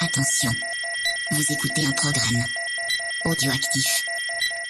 Attention, vous écoutez un programme audioactif.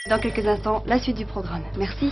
Dans quelques instants, la suite du programme. Merci.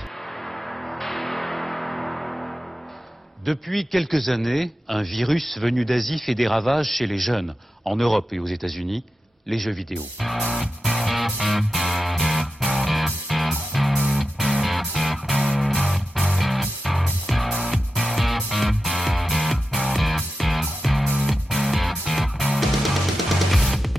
Depuis quelques années, un virus venu d'Asie fait des ravages chez les jeunes, en Europe et aux États-Unis, les jeux vidéo.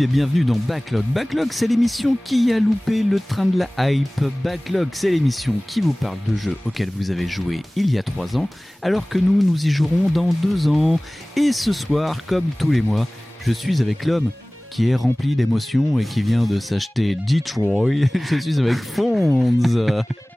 Et bienvenue dans Backlog. Backlog, c'est l'émission qui a loupé le train de la hype. Backlog, c'est l'émission qui vous parle de jeux auxquels vous avez joué il y a 3 ans, alors que nous, nous y jouerons dans 2 ans. Et ce soir, comme tous les mois, je suis avec l'homme qui est rempli d'émotions et qui vient de s'acheter Detroit. Je suis avec Fonz.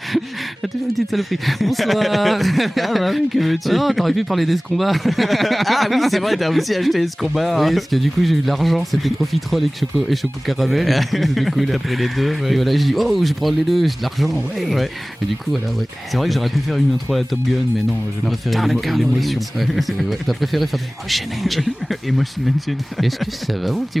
Ah, toujours une petite saloperie. Bonsoir. ah bah oui, que veux-tu non, t'aurais pu parler des combats. Ah oui, c'est vrai, t'as aussi acheté ce combat. Oui, parce que du coup, j'ai eu de l'argent. C'était Profiterol et Choco, et Choco Caramel. Du coup, C'était cool. T'as pris les deux. ouais. Et voilà, j'ai dit, oh, je vais prendre les deux, j'ai de l'argent, ouais. Ouais. Et du coup, voilà, ouais. C'est vrai que j'aurais pu faire une intro à la Top Gun, mais non, j'ai préféré l'émo- l'émotion. Ouais, ouais. T'as préféré faire des Motion Engine. Emotion Engine. Est-ce que ça va, mon petit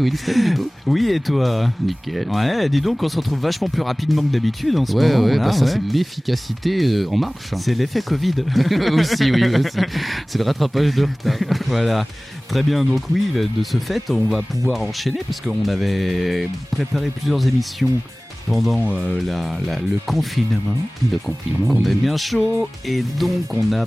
Winston, du coup? Oui, et toi? Nickel. Ouais, dis donc, on se retrouve vachement plus rapidement que d'habitude en ce Ouais, moment. ouais, là, bah ça, ouais. c'est l'efficacité euh, en marche. C'est l'effet Covid. aussi, oui, aussi. C'est le rattrapage de retard. voilà. Très bien. Donc oui, de ce fait, on va pouvoir enchaîner parce qu'on avait préparé plusieurs émissions pendant euh, la, la- le confinement. Le confinement. On oui. est bien chaud et donc on a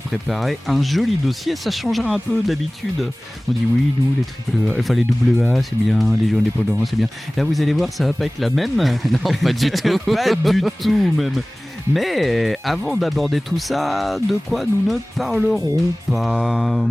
préparé un joli dossier. Ça changera un peu d'habitude. On dit oui, nous les triple A, enfin les double A, c'est bien, les jeux indépendants, c'est bien. Là, vous allez voir, ça va pas être la même. Non, pas du tout. pas du tout même. Mais avant d'aborder tout ça, de quoi nous ne parlerons pas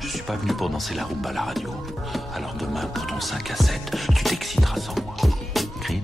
Je suis pas venu pour danser la rumba à la radio. Alors demain, pour ton 5 à 7, tu t'exciteras sans moi. Crime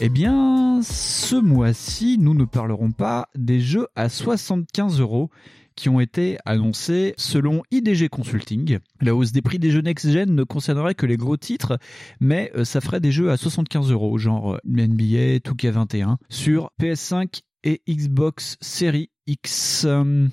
Eh bien, ce mois-ci, nous ne parlerons pas des jeux à 75 euros qui ont été annoncés selon IDG Consulting. La hausse des prix des jeux next-gen ne concernerait que les gros titres, mais euh, ça ferait des jeux à 75 euros, genre euh, NBA, 2K21, sur PS5 et Xbox Series X. Euh,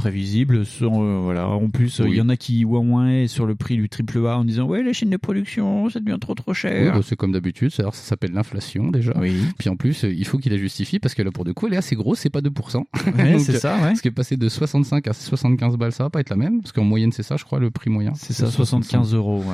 prévisible. Sans, euh, voilà. En plus, euh, il Oui. y en a qui ouin sur le prix du triple A en disant ouais les chaînes de production ça devient trop trop Oui, cher. bah, c'est comme d'habitude, c'est-à-dire ça s'appelle l'inflation déjà. Oui, Puis en plus, euh, il faut qu'il la justifie parce que là, pour de coup, elle est assez grosse, c'est pas 2%. Ouais, c'est ça, ouais. Parce que passer de 65 à 75 balles, ça va pas être la même. Parce qu'en moyenne, c'est ça, je crois, le prix moyen. C'est ça, 75 euros, ouais.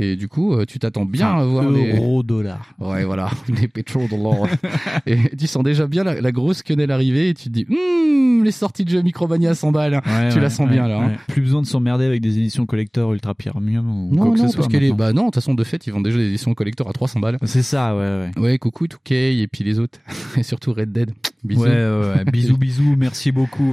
ouais. Et du coup, tu t'attends bien Enfin, à voir les. euros, dollars. Ouais, voilà, les pétrodollars. et tu sens déjà bien la, la grosse quenelle arriver et tu te dis, hum, les sorties de jeux Micromania 100 balles. Ouais, Tu la sens bien, là, hein. Plus besoin de s'emmerder avec des éditions collector ultra premium ou quoi Non, que non, ce soit. parce maintenant. Bah non, de toute façon, de fait, ils vendent déjà des éditions collector à 300 balles. C'est ça, ouais, ouais. Ouais, coucou, 2K et puis les autres. et surtout Red Dead. Bisous. Ouais, ouais, bisous, bisous, merci beaucoup.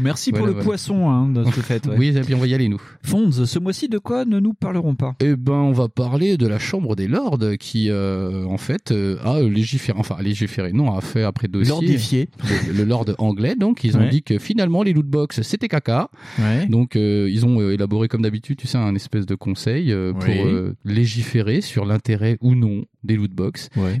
Merci pour le voilà. poisson hein, de ce fait. Ouais. Oui, et puis on va y aller, nous. Fonds, ce mois-ci, de quoi ne nous parlerons pas? Eh ben, on va parler de la Chambre des Lords qui, euh, en fait, euh, a légiféré, enfin, a légiféré, non, a fait après dossier. Lordifié. Le, le Lord anglais, donc, ils ont Ouais. dit que finalement, les lootbox, c'était caca. Ouais. Donc, euh, ils ont euh, élaboré, comme d'habitude, tu sais, un espèce de conseil euh, pour Oui. légiférer sur l'intérêt ou non des lootbox. Ouais.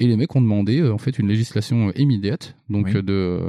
Et les mecs ont demandé, euh, en fait, une législation euh, immédiate, donc Oui. euh, de,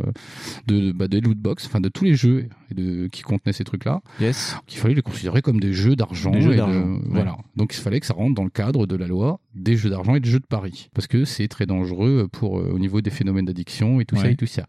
de, bah, des lootbox, enfin, de tous les jeux de, qui contenaient ces trucs-là Yes. qu'il fallait les considérer comme des jeux d'argent. Des jeux de- ouais. Voilà. Donc il fallait que ça rentre dans le cadre de la loi des jeux d'argent et des jeux de paris. Parce que c'est très dangereux pour, au niveau des phénomènes d'addiction et tout ça et tout ça.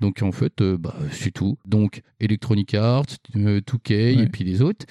Donc en fait, euh, bah, c'est tout. Donc Electronic Arts, euh, 2K Ouais. et puis les autres,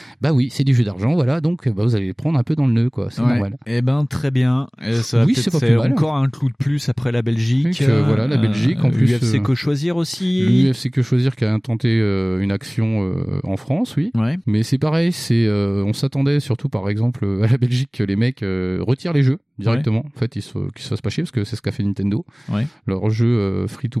bah oui, c'est du jeu d'argent, voilà. Donc bah, vous allez les prendre un peu dans le nœud, quoi. C'est normal. Eh ben, très bien. Et ça va Oui, c'est pas plus mal. encore un clou de plus après la Belgique. Euh, voilà, la Belgique, en plus, L'UFC euh, que choisir aussi. L'UFC que choisir qui a intenté euh, une action euh, en France, oui. Ouais. Mais c'est pareil, c'est on s'attendait surtout par exemple à la Belgique que les mecs euh, retirent les jeux directement. En fait, ils se, qu'ils se fassent pas chier parce que c'est ce qu'a fait Nintendo. Ouais. Leur jeu free to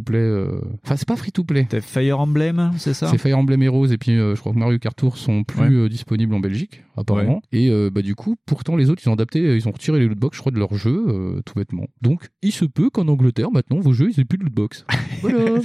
play, enfin c'est pas free to play. T'as Fire Emblem, c'est ça? C'est Fire Emblem Heroes et puis euh, je crois que Mario Kart Tour sont plus Ouais. euh, disponibles en Belgique apparemment. Et euh, bah du coup, pourtant les autres ils ont adapté, euh, ils ont retiré les lootbox je crois de leur jeu euh, tout bêtement. Donc il se peut qu'en Angleterre maintenant vos jeux ils aient plus de lootbox. voilà.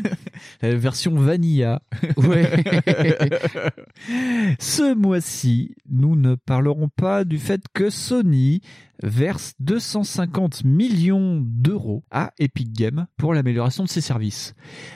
La version vanilla. Ouais. Ce mois-ci, nous ne parlerons pas du fait que Sony verse 250 millions d'euros à Epic Games pour l'amélioration de ses services.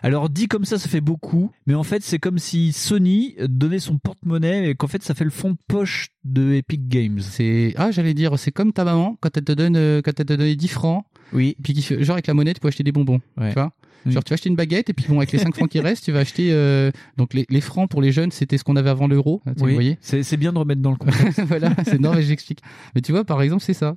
Alors dit comme ça, ça fait beaucoup, mais en fait c'est comme si Sony donnait son porte-monnaie et qu'en fait ça fait le fond de poche de Epic Games. C'est ah j'allais dire c'est comme ta maman quand elle te donne euh, quand elle te donne 10 francs Oui. puis genre avec la monnaie tu peux acheter des bonbons Ouais. tu vois Oui. genre tu vas acheter une baguette et puis bon avec les 5 francs qui restent tu vas acheter euh, donc les, les francs pour les jeunes c'était ce qu'on avait avant l'euro voyez c'est bien de remettre dans le contexte. voilà, c'est non mais j'explique. Mais tu vois, par exemple, c'est ça.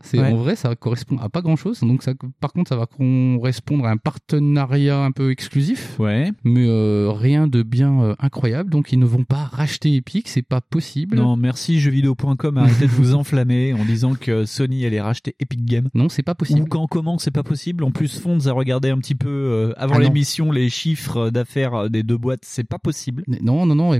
C'est Ouais. en vrai, ça correspond à pas grand chose. Donc ça, par contre, ça va correspondre à un partenariat un peu exclusif, ouais. mais euh, rien de bien euh, incroyable. Donc ils ne vont pas racheter Epic, c'est pas possible. Non, merci jeuxvideo.com, arrêtez de vous enflammer en disant que Sony allait racheter Epic Games. Non, c'est pas possible. Ou quand comment, c'est pas possible. En plus, Fonds a regardé un petit peu euh, avant Ah l'émission les chiffres d'affaires des deux boîtes, c'est pas possible. Non, non, non. Et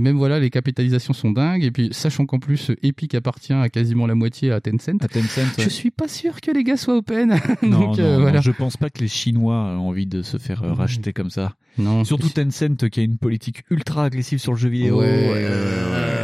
même voilà, les capitalisations sont dingues. Et puis sachant qu'en plus, Epic appartient à quasiment la moitié à Tencent. À Tencent, Je suis pas sûr que les gars soient open. Non, Donc non, euh, non, je pense pas que les Chinois ont envie de se faire euh, racheter comme ça. Non, Surtout Tencent qui a une politique ultra agressive sur le jeu vidéo. Ouais, Euh,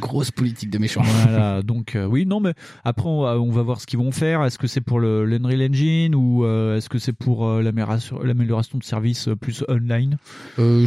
grosse politique de méchants. Voilà, donc euh, oui, non, mais après on va, on va voir ce qu'ils vont faire. Est-ce que c'est pour le l'Unreal Engine ou euh, est-ce que c'est pour euh, l'amélioration l'amélioration de services plus online? Je-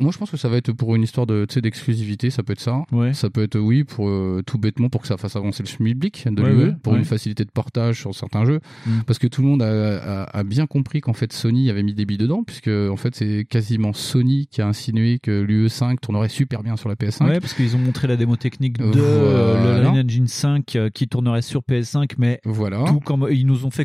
moi, je pense que ça va être pour une histoire de, d'exclusivité, ça peut être ça. Ouais. Ça peut être, oui, pour tout bêtement, pour que ça fasse avancer le schmilblick de Ouais, l'UE, ouais, pour une facilité de portage sur certains jeux. Mm. Parce que tout le monde a, a- a bien compris qu'en fait Sony avait mis des billes dedans, puisque en fait c'est quasiment Sony qui a insinué que l'UE5 tournerait super bien sur la PS5. Ouais, parce qu'ils ont montré la démo technique de Voilà. euh, le Unreal Engine 5 euh, qui tournerait sur PS5, mais Voilà. tout comme ils nous ont fait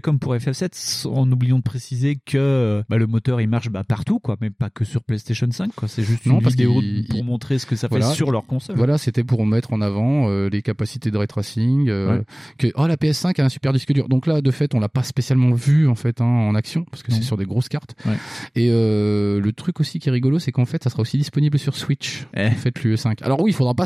comme pour FF7 en oubliant de préciser que euh, bah, le moteur il marche bah, partout quoi mais pas que sur PlayStation 5 quoi c'est juste Non, une parce vidéo pour il- montrer ce que ça Voilà. fait sur leur console Voilà, c'était pour mettre en avant euh, les capacités de ray tracing, euh, Ouais. que oh la PS5 a un super disque dur. Donc là, de fait, on l'a pas spécialement vu en fait hein, en action parce que c'est sur des grosses cartes. Ouais. Et euh, le truc aussi qui est rigolo, c'est qu'en fait, ça sera aussi disponible sur Switch. Eh. En fait, l'UE5. Alors oui, il faudra pas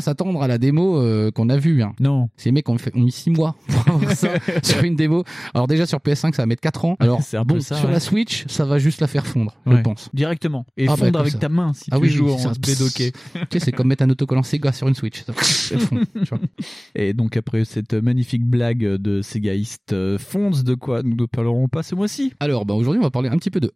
s'attendre à la démo euh, qu'on a vue. Hein. non Ces mecs ont, fait, ont mis 6 mois pour avoir ça sur une démo. Alors déjà sur PS5, ça va mettre 4 ans. Alors C'est un bon, ça, sur ouais. la Switch, ça va juste la faire fondre, Ouais. je pense. directement et Ah, bah, fondre comme avec ça. ta main si Ah tu oui, joues en bédoqué Ok, c'est comme mettre un autocollant Sega sur une Switch. Ça, elle fond, tu vois. et donc après cette magnifique blague de Segaïste euh, Fonds de quoi nous ne parlerons pas ce mois-ci Alors, bah, aujourd'hui, on va parler un petit peu de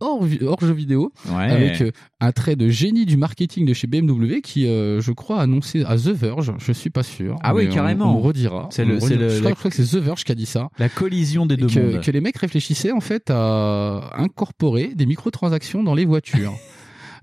hors, hors jeu vidéo. ouais avec euh, un trait de génie du marketing de chez BMW qui, euh, je crois, a annoncé à The Verge, je suis pas sûr. Ah oui, on- carrément. On, redira. C'est le- redira. le- je, crois, la- je crois que c'est The Verge qui a dit ça. la collision des deux que, mondes que les mecs réfléchissaient en fait à incorporer des microtransactions dans les voitures.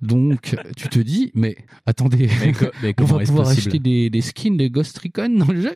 Donc, tu te dis, mais attendez, mais, on va pouvoir acheter des, des skins de Ghost Recon dans le jeu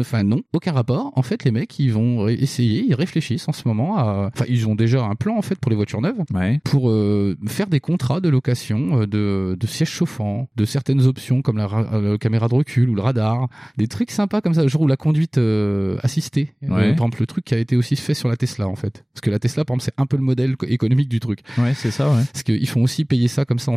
Enfin non, aucun rapport. En fait, les mecs, ils vont essayer, ils réfléchissent en ce moment à... Enfin, ils ont déjà un plan en fait pour les voitures neuves ouais pour euh, faire des contrats de location euh, de, de sièges chauffants, de certaines options comme la, euh, caméra de recul ou le radar, des trucs sympas comme ça, genre ou la conduite euh, assistée. Euh, par exemple, le truc qui a été aussi fait sur la Tesla en fait. Parce que la Tesla, par exemple, c'est un peu le modèle co- économique du truc. ouais c'est ça ouais Parce qu'ils font aussi payer ça comme ça en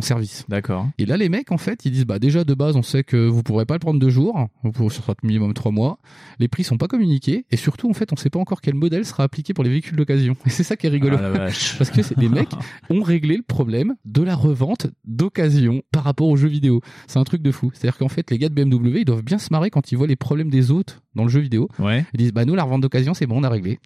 service. d'accord Et là, les mecs, en fait, ils disent, bah, déjà, de base, on sait que vous pourrez pas le prendre deux jours. Vous pourrez, sera minimum trois mois. Les prix sont pas communiqués. Et surtout, en fait, on sait pas encore quel modèle sera appliqué pour les véhicules d'occasion. Et c'est ça qui est rigolo. Ah. Parce que les mecs ont réglé le problème de la revente d'occasion par rapport aux jeux vidéo. C'est un truc de fou. C'est-à-dire qu'en fait, les gars de BMW, ils doivent bien se marrer quand ils voient les problèmes des autres dans le jeu vidéo. ouais Ils disent, bah, nous, la revente d'occasion, c'est bon, on a réglé.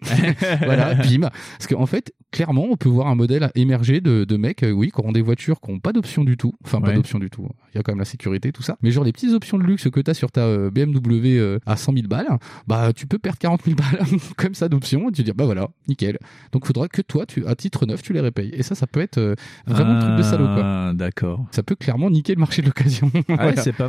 voilà, bim. Parce qu'en fait, clairement, on peut voir un modèle émerger de, de mecs, euh, oui, qui auront des voitures qui n'ont pas d'option du tout. Enfin, pas d'option du tout. Il y a quand même la sécurité, tout ça. Mais genre, les petites options de luxe que tu as sur ta euh, BMW euh, à 100 000 balles, bah, tu peux perdre 40 000 balles comme ça d'options et tu dis, bah voilà, nickel. Donc, il faudra que toi, tu, à titre neuf, tu les repayes. Et ça, ça peut être euh, vraiment un truc de salaud, quoi. Ah, d'accord Ça peut clairement niquer le marché de l'occasion. Ah ouais, Voilà. c'est pas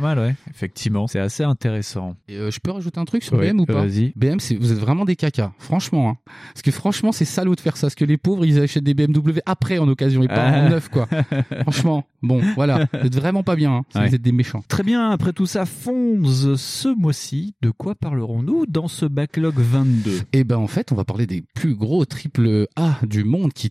mal, ouais. Effectivement, c'est assez intéressant. Et, je peux rajouter un truc sur BM ou pas vas-y. BM, vous êtes vraiment des cacas, franchement. Hein. Parce que franchement, c'est salaud de faire ça. Parce que les pauvres, ils achètent des BMW après en occasion et pas Ah. en neuf, quoi. franchement, bon, voilà, vous êtes vraiment pas bien. Hein. Ouais. Vous êtes des méchants. Très bien, après tout ça, Fonz, ce mois-ci, de quoi parlerons-nous dans ce backlog 22 Et ben en fait, on va parler des plus gros triple A du monde qui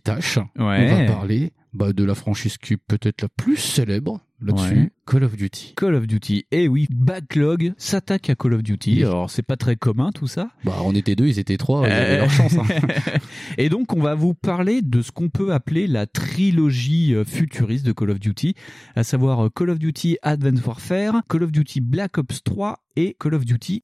tâchent. On va parler bah, de la franchise qui est peut-être la plus célèbre là-dessus. Ouais. Call of Duty. Call of Duty. Et oui, Backlog s'attaque à Call of Duty. Oui. Alors, c'est pas très commun tout ça. Bah, on était deux, ils étaient trois, ils Euh, avaient leur chance. hein. Et donc, on va vous parler de ce qu'on peut appeler la trilogie euh, futuriste de Call of Duty, à savoir euh, Call of Duty Advanced Warfare, Call of Duty Black Ops 3 et Call of Duty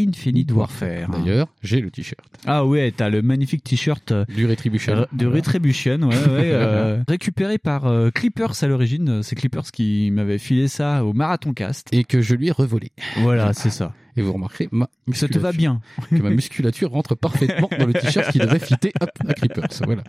Infinite Warfare. D'ailleurs, j'ai le t-shirt Ah ouais, t'as le magnifique t-shirt euh, du Retribution. De Retribution, ouais, ouais, euh, récupéré par euh, Clippers à l'origine. C'est Clippers qui m'avait filé ça au Marathon Cast. Et que je lui ai revolé. Voilà, c'est ça. Et vous remarquerez, ma Ça te va musculature- bien. que ma musculature rentre parfaitement dans le t-shirt qui devrait fitter hop, à Creepers. Voilà,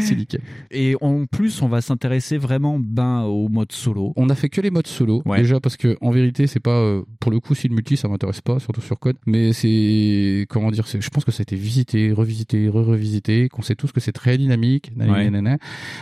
c'est nickel. Et en plus, on va s'intéresser vraiment ben au mode solo. On a fait que les modes solo Ouais. déjà parce que en vérité c'est pas euh, pour le coup si le multi ça m'intéresse pas surtout sur code mais c'est comment dire c'est je pense que ça a été visité revisité re-revisité qu'on sait tous que c'est très dynamique nanana, Ouais. nanana.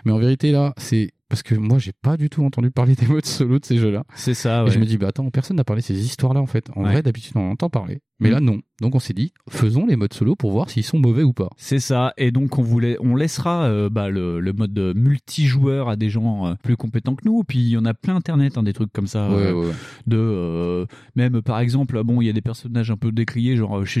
mais en vérité là c'est parce que moi j'ai pas du tout entendu parler des modes solo de ces jeux là C'est ça, et je me dis bah attends personne n'a parlé de ces histoires là en fait. En Ouais. vrai d'habitude on en entend parler mais Mm. là non donc on s'est dit faisons les modes solo pour voir s'ils sont mauvais ou pas C'est ça, et donc on voulait, on laissera euh, bah, le, le mode multijoueur à des gens euh, plus compétents que nous. Puis il y en a plein internet, hein, des trucs comme ça. Ouais, euh, ouais, ouais. De même par exemple, bon, il y a des personnages un peu décriés, genre chez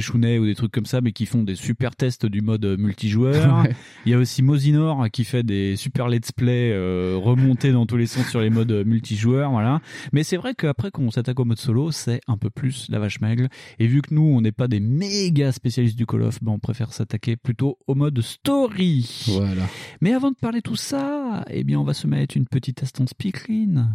Chounet ou des trucs comme ça, mais qui font des super tests du mode multijoueur. Il y a aussi Mosinor qui fait des super let's play remontés dans tous les sens sur les modes multijoueurs, voilà. Mais c'est vrai qu'après qu'on s'attaque au mode solo, c'est un peu plus la vache maigre. Et vu que nous, on n'est pas des méga spécialistes du Call of, ben on préfère s'attaquer plutôt au mode story. voilà Mais avant de parler tout ça, eh bien, on va se mettre une petite instance speakerine.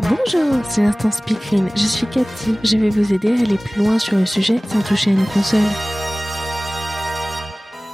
Bonjour, c'est l'instant Speakerine. Je suis Cathy. Je vais vous aider à aller plus loin sur le sujet sans toucher à une console.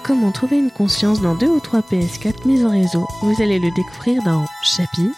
Comment trouver une conscience dans deux ou trois PS4 mises en réseau? Vous allez le découvrir dans Chapi.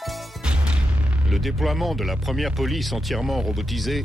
Le déploiement de la première police entièrement robotisée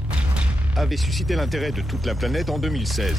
avait suscité l'intérêt de toute la planète en 2016.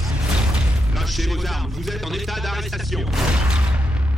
Lâchez vos armes, vous êtes en état d'arrestation.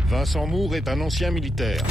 Vincent Moore est un ancien militaire.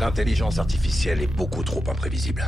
L'intelligence artificielle est beaucoup trop imprévisible.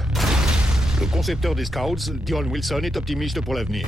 Le concepteur des Scouts, Dion Wilson, est optimiste pour l'avenir.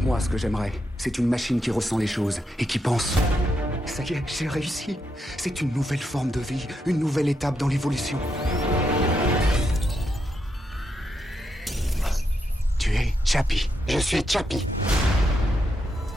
Moi, ce que j'aimerais, c'est une machine qui ressent les choses et qui pense. Ça y est, j'ai réussi. C'est une nouvelle forme de vie, une nouvelle étape dans l'évolution. Chappie. Je suis Chappie.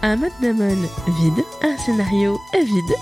Un mode Damon vide, un scénario vide,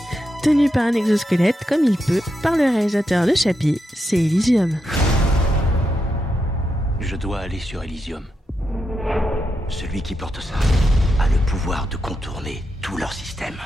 tenu par un exosquelette comme il peut par le réalisateur de Chapi, c'est Elysium. Je dois aller sur Elysium. Celui qui porte ça a le pouvoir de contourner tout leur système.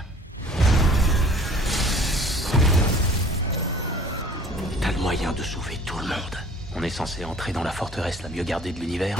T'as le moyen de sauver tout le monde. On est censé entrer dans la forteresse la mieux gardée de l'univers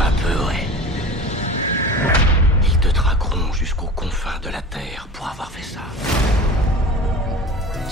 Un peu, ouais. Ils te traqueront jusqu'aux confins de la Terre pour avoir fait ça.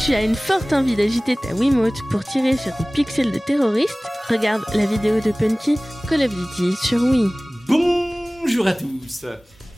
Tu as une forte envie d'agiter ta Wiimote pour tirer sur des pixels de terroristes? Regarde la vidéo de Punky Call of Duty sur Wii. Bonjour à tous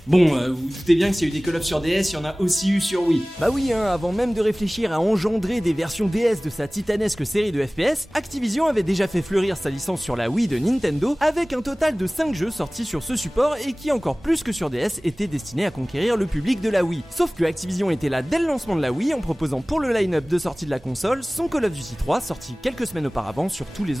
Bon, euh, vous vous doutez bien que s'il y a eu des Call of sur DS, il y en a aussi eu sur Wii. Bah oui, hein, avant même de réfléchir à engendrer des versions DS de sa titanesque série de FPS, Activision avait déjà fait fleurir sa licence sur la Wii de Nintendo avec un total de 5 jeux sortis sur ce support et qui encore plus que sur DS étaient destinés à conquérir le public de la Wii. Sauf que Activision était là dès le lancement de la Wii en proposant pour le line-up de sortie de la console son Call of Duty 3 sorti quelques semaines auparavant sur tous les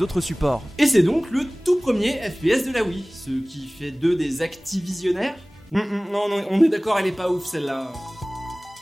autres supports. Et c'est donc le tout premier FPS de la Wii, ce qui fait d'eux des Activisionnaires. Hum, hum, non, non, on est d'accord, elle est pas ouf celle-là.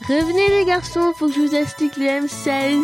Revenez les garçons, faut que je vous explique le M16.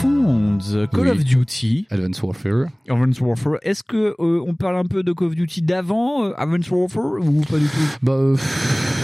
Fonds, Call Oui. of Duty, Advanced Warfare Advanced Warfare. Est-ce que euh, on parle un peu de Call of Duty d'avant euh, Advanced Warfare ou pas du tout? Bah, euh,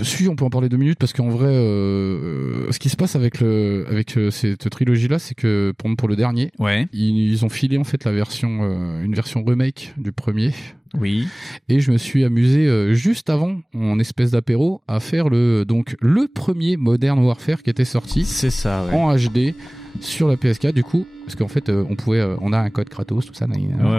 si, on peut en parler deux minutes parce qu'en vrai, euh, euh, ce qui se passe avec le, avec euh, cette trilogie-là, c'est que pour, pour le dernier, Ouais. ils, ils ont filé en fait la version, euh, une version remake du premier. Oui. Et je me suis amusé euh, juste avant, en espèce d'apéro, à faire le donc le premier Modern Warfare qui était sorti C'est ça, ouais. en HD sur la PS4. Du coup, parce qu'en fait, euh, on pouvait, euh, on a un code Kratos, tout ça. nan. Ouais,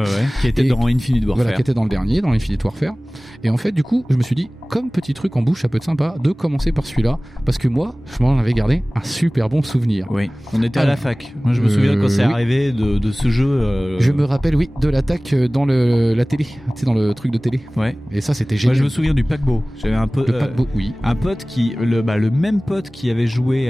ouais, qui était dans Infinite Warfare. Voilà, qui était dans le dernier, dans Infinite Warfare. Et en fait, du coup, je me suis dit, comme petit truc en bouche, ça peut être sympa de commencer par celui-là, parce que moi, je m'en avais gardé un super bon souvenir. Oui. On était à la fac. Moi, je me souviens quand c'est oui. arrivé de, de ce jeu. euh, Je me rappelle, oui, de l'attaque euh, dans le, la télé, tu sais, dans le truc de télé. Ouais. Et ça, c'était Moi, génial. je me souviens du paquebot. J'avais un peu. Le paquebot, oui. Un pote qui, le, bah, le même pote qui avait joué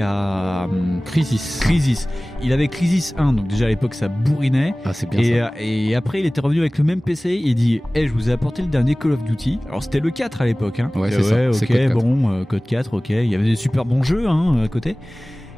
à hum, Crisis. Crisis. Il avait Crisis 1, donc déjà à l'époque ça bourrinait. Ah, c'est bien Et, ça. euh, et après, il était revenu avec le même PC. Il dit Eh, je vous ai apporté le dernier Call of Duty. Alors, c'était le 4 à l'époque. Hein. Ouais, Et c'est ça, c'est Ok, Code 4. bon, euh, Code 4, ok. Il y avait des super bons jeux hein, à côté.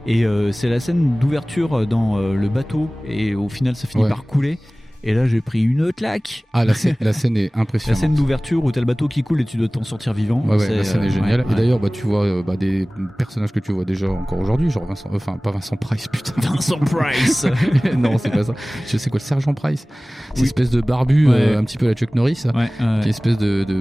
Et euh, c'est la scène d'ouverture dans euh, le bateau. Et au final, ça finit Ouais. par couler. Et là, j'ai pris une claque. Ah, la scène, la scène est La impressionnante. scène d'ouverture où t'as le bateau qui coule et tu dois t'en sortir vivant. Ouais, ouais, la scène euh, est géniale. ouais, Et d'ailleurs, bah, tu vois euh, bah, des personnages que tu vois déjà encore aujourd'hui, genre Vincent, euh, enfin pas Vincent Price, putain. Vincent Price. non, c'est pas ça. Je sais quoi, le sergent Price. C'est Oui. espèce de barbu, euh, un petit peu la Chuck Norris, Ouais, ouais. qui est espèce de, de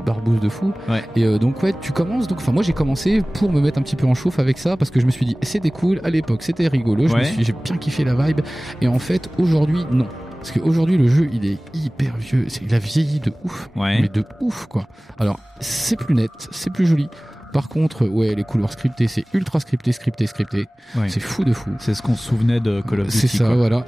barbouze de fou. Ouais. Et euh, donc ouais, tu commences. Donc, enfin moi j'ai commencé pour me mettre un petit peu en chauffe avec ça parce que je me suis dit c'était cool à l'époque, c'était rigolo. J'ai bien kiffé la vibe. Et en fait aujourd'hui non. Parce qu'aujourd'hui le jeu il est hyper vieux, il a vieilli de ouf, Ouais. mais de ouf quoi. Alors c'est plus net, c'est plus joli. Par contre, ouais, les couloirs scriptés, c'est ultra scripté, scripté, scripté. Ouais. C'est fou de fou. C'est ce qu'on se souvenait de Call of Duty. C'est ça, quoi. voilà.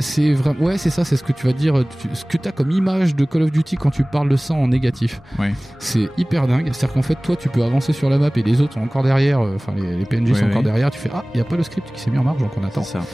C'est vraiment, ouais, c'est ça, c'est ce que tu vas dire, tu- ce que tu as comme image de Call of Duty quand tu parles de ça en négatif. Ouais. C'est hyper dingue. C'est-à-dire qu'en fait, toi, tu peux avancer sur la map et les autres sont encore derrière, euh, enfin, les, les PNJ Ouais, sont encore derrière. Tu fais, ah, il n'y a pas le script qui s'est mis en marche, donc on attend. C'est ça.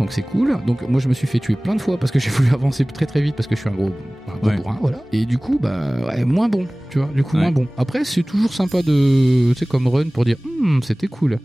Donc c'est cool. Donc moi, je me suis fait tuer plein de fois parce que j'ai voulu avancer très très vite parce que je suis un gros, un gros Ouais. bourrin, voilà. Et du coup, bah, ouais, moins bon, tu vois, du coup, Ouais. moins bon. Après, c'est toujours sympa de, tu sais, comme run pour dire, Hum, c'était cool.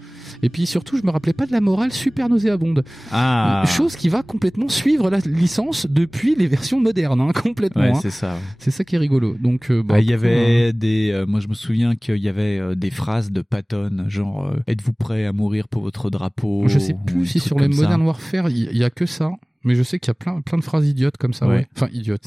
Et puis surtout, je me rappelais pas de la morale super nauséabonde. Ah. Chose qui va complètement suivre la licence depuis les versions modernes, hein, complètement. Ouais, hein. c'est ça. C'est ça qui est rigolo. Donc, euh, bah, il y avait des. euh, moi, je me souviens qu'il y avait euh, des phrases de Patton, genre Êtes-vous prêt à mourir pour votre drapeau Je sais plus si sur les. Modern Warfare, il il y, a que ça. Mais je sais qu'il y a plein, plein de phrases idiotes comme ça. Ouais. Ouais. Enfin, idiotes.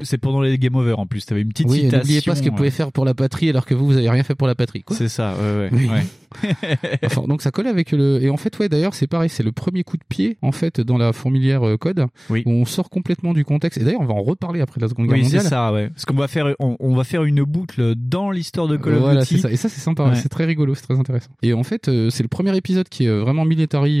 c'est pendant les Game Over en plus. T'avais une petite Oui, citation. n'oubliez pas ce que vous pouvez euh, faire pour la patrie alors que vous, vous avez rien fait pour la patrie. C'est ça, ouais, ouais. Oui. ouais. Enfin, donc ça colle avec le. Et en fait, ouais, d'ailleurs, c'est pareil, c'est le premier coup de pied en fait dans la fourmilière euh, code Oui. où on sort complètement du contexte. Et d'ailleurs, on va en reparler après la Seconde Guerre Oui, c'est ça, ouais. Parce qu'on va faire, on, on va faire une boucle dans l'histoire de Call of voilà, Duty. ça. Et ça, c'est sympa. Ouais. C'est très rigolo, c'est très intéressant. Et en fait, euh, c'est le premier épisode qui est vraiment military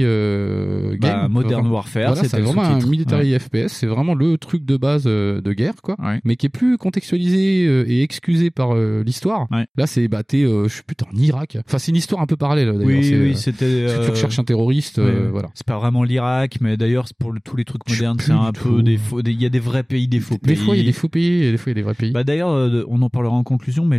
euh, Bah, game. Modern Vraiment. Warfare, Voilà, c'est vraiment un sous-titre. military FPS. C'est vraiment le truc de base euh, de guerre, quoi. Ouais. Mais qui est plus contextualisé euh, et excusé par euh, l'histoire. Ouais. Là, c'est bah t'es, je plus, t'es en Irak. Enfin, c'est une histoire un peu parallèle. D'ailleurs. Oui, C'est, oui, c'était. si tu recherches un terroriste, voilà. C'est pas vraiment l'Irak, mais d'ailleurs, pour le- tous les trucs modernes, c'est un peu des faux. Il y a des vrais pays, des faux pays. Des fois, il y a des faux pays et des fois, il y a des vrais pays. Bah d'ailleurs, on en parlera en conclusion, mais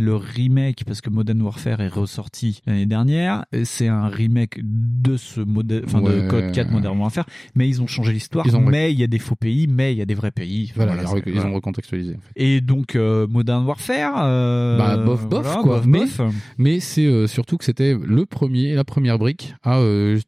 le remake, parce que Modern Warfare est ressorti l'année dernière, c'est un remake de ce modèle, enfin Ouais. de Code 4 Modern Warfare, mais ils ont changé l'histoire. Ils ont- Mais il y a des faux pays, mais il y a des vrais pays. voilà, Voilà, ils, voilà. ont recontextualisé. En fait. Et donc euh, Modern Warfare, euh, Bah, bof, bof, voilà, quoi. bof, mais bof. mais c'est euh, surtout que c'était le premier, la première brique à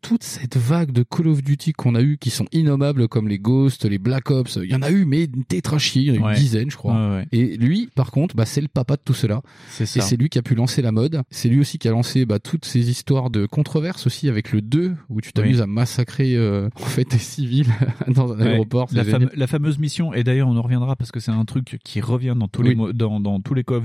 toute cette vague de Call of Duty qu'on a eu qui sont innommables comme les Ghosts, les Black Ops. Il y en a eu, mais une tétrachier, il y en a eu Ouais. une dizaine, je crois. Ouais, ouais. Et lui, par contre, bah, c'est le papa de tout cela. C'est Et c'est lui qui a pu lancer la mode. C'est lui aussi qui a lancé bah, toutes ces histoires de controverses aussi avec le 2 où tu t'amuses Oui. à massacrer euh, en fait des civils dans un Ouais, aéroport. c'est la, génial. fame- la fameuse mission, et d'ailleurs on en reviendra parce que c'est un truc qui revient dans tous les Oui. dans, dans tous les Call of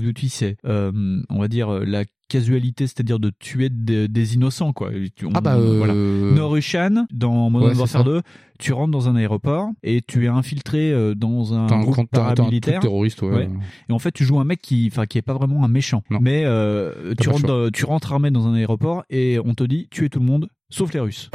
Duty, c'est euh, on va dire euh, la casualité, c'est-à-dire de tuer des, des innocents quoi. On- Ah bah euh, voilà. Norushan dans Modern Warfare ça. 2, tu rentres dans un aéroport et tu es infiltré dans un un- groupe un paramilitaire. truc terroriste, ouais. Ouais. Et en fait, tu joues un mec qui, enfin, qui est pas vraiment un méchant, Non. mais euh, tu rentres, dans- tu rentres armé dans un aéroport et on te dit tuer tout le monde, sauf les Russes.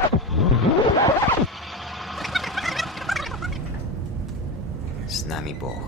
Snami Bor.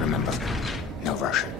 Remember, no Russian.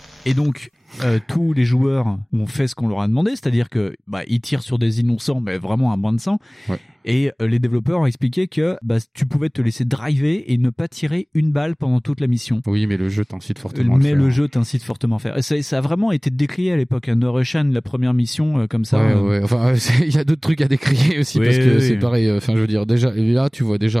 Et donc, euh, tous les joueurs ont fait ce qu'on leur a demandé, c'est-à-dire que bah, ils tirent sur des innocents, mais vraiment un bain de sang. Ouais. Et euh, les développeurs ont expliqué que bah, tu pouvais te laisser driver et ne pas tirer une balle pendant toute la mission. Oui, mais le jeu t'incite fortement. à Mais le le faire. jeu t'incite fortement à faire. Ça, ça a vraiment été décrié à l'époque. Un Russian, la première mission euh, comme ça. Ouais, euh, ouais. Enfin, il y a d'autres trucs à décrier aussi Oui, parce que oui, c'est oui. pareil. euh, Enfin, je veux dire, déjà là, tu vois déjà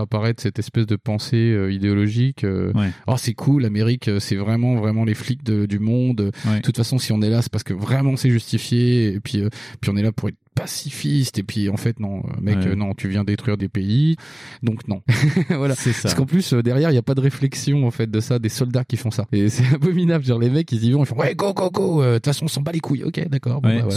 apparaître cette espèce de pensée euh, idéologique. Ouais. Oh, c'est cool, l'Amérique, c'est vraiment, vraiment les flics de- du monde. Ouais. De toute façon, si on est là, c'est parce que vraiment c'est justifié. Et puis, euh, puis on est là pour être pacifiste. Et puis, en fait, non, euh, mec, Ouais. euh, non, tu viens détruire des pays, donc non. voilà. C'est ça. Parce qu'en plus, euh, derrière, il n'y a pas de réflexion en fait de ça, des soldats qui font ça. Et c'est abominable. Genre les mecs, ils y vont, ils font ouais, go, go, go. euh, De toute façon, on s'en bat les couilles. Ok, d'accord. bon, Ouais, bah, voilà.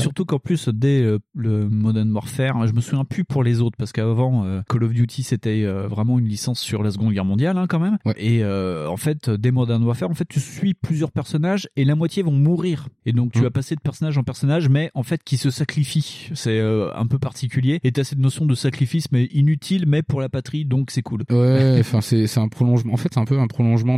Surtout qu'en plus, dès euh, le Modern Warfare, hein, je me souviens plus pour les autres, parce qu'avant, euh, Call of Duty, c'était euh, vraiment une licence sur la Seconde Guerre mondiale, hein, quand même. Et euh, en fait, dès Modern Warfare, en fait, tu suis plusieurs personnages et la moitié vont mourir. Et donc, tu Mm. vas passer de personnage en personnage, mais en fait, qui se sacrifie. C'est euh, un peu particulier. Et t'as cette notion de sacrifice, mais inutile, mais pour la patrie, donc c'est cool. Ouais, enfin c'est c'est un prolongement. En fait, c'est un peu un prolongement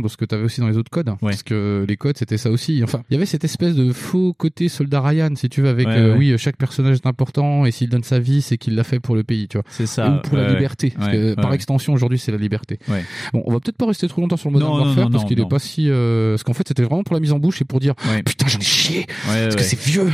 de ce que tu avais aussi dans les autres codes, parce que les codes c'était ça aussi. Enfin, il y avait cette espèce de faux côté soldat Ryan, si tu veux, avec Ouais, euh, ouais. oui, chaque personnage est important et s'il donne sa vie, c'est qu'il l'a fait pour le pays, tu vois. C'est ça. Ou pour la liberté, parce que par extension aujourd'hui c'est la liberté. Ouais. Bon, on va peut-être pas rester trop longtemps sur le Modern Non, Warfare non, parce qu'il est pas si, euh, parce qu'en fait c'était vraiment pour la mise en bouche et pour dire putain j'en ai chié parce que c'est vieux.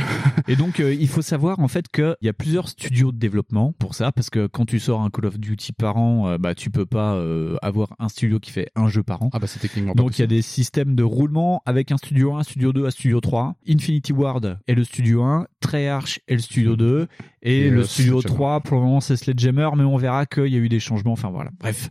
Et donc, euh, il faut savoir en fait qu'il y a plusieurs studios de développement pour ça, parce que quand tu sors un Call of Duty par an, euh, bah tu peux pas euh, avoir un studio qui fait un jeu par an. Ah bah c'est techniquement Donc il y a des systèmes de roulement avec un studio 1, studio 2, un studio 3. Infinity Ward est le studio 1, Treyarch est le studio 2 et, Et, le euh, studio Sledgehammer. 3 pour le moment c'est Sledgehammer, mais on verra qu'il y a eu des changements. Enfin voilà, bref.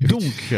Donc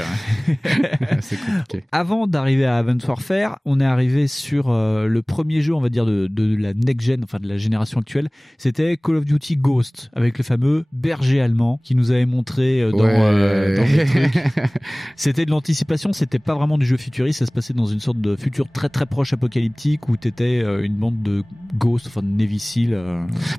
avant d'arriver à Advanced Warfare, on est arrivé sur euh, le premier jeu, on va dire, de, de la next-gen, enfin de la génération actuelle. C'était Call of Duty Ghost, avec le fameux berger allemand qui nous avait montré euh, dans, Ouais. euh, dans les trucs. C'était de l'anticipation, c'était pas vraiment du jeu futuriste, ça se passait dans une sorte de futur très très proche apocalyptique où t'étais une bande de ghosts, enfin de Navy Seal.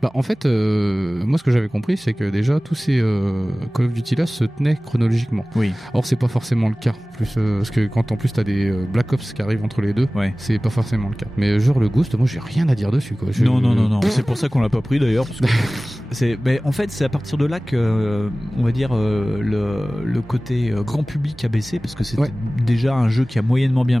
Bah, en fait, euh, moi, ce que j'avais compris, c'est que déjà tous ces euh, Call of Duty là se tenaient chronologiquement. Oui. Or, c'est pas forcément le cas. Plus, euh, parce que quand en plus t'as des Black Ops qui arrivent entre les deux, c'est pas forcément le cas. Mais genre le Ghost, moi, j'ai rien à dire dessus, quoi. Je- Non, non, non, non. C'est pour ça qu'on l'a pas pris d'ailleurs. c'est, mais en fait, c'est à partir de là que, on va dire, le, le côté grand public a baissé parce que c'était Ouais. déjà un jeu qui a moyennement bien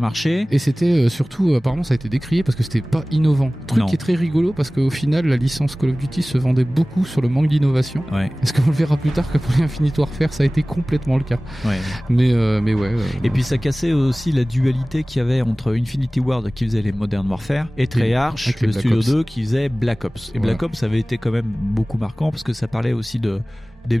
marché. Et c'était surtout, apparemment, ça a été décrié parce que c'était pas innovant. Truc Non. qui est très rigolo parce qu'au final, la licence Call of Duty se beaucoup sur le manque d'innovation. Ouais. Est-ce qu'on le verra plus tard que pour les Infinite Warfare, ça a été complètement le cas. Ouais. Mais, euh, mais ouais. euh, Et puis ça cassait aussi la dualité qu'il y avait entre Infinity Ward qui faisait les Modern Warfare et Treyarch, le studio Ops. 2 qui faisait Black Ops. Et Black. Ops avait été quand même beaucoup marquant parce que ça parlait aussi de des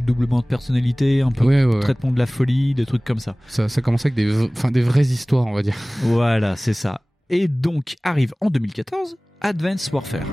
doublements de personnalité, un peu Ouais, ouais, ouais. traitement de la folie, des trucs comme ça. ça, ça commençait avec des, enfin, des vraies histoires, on va dire. Voilà, c'est ça. Et donc arrive en 2014 Advanced Warfare.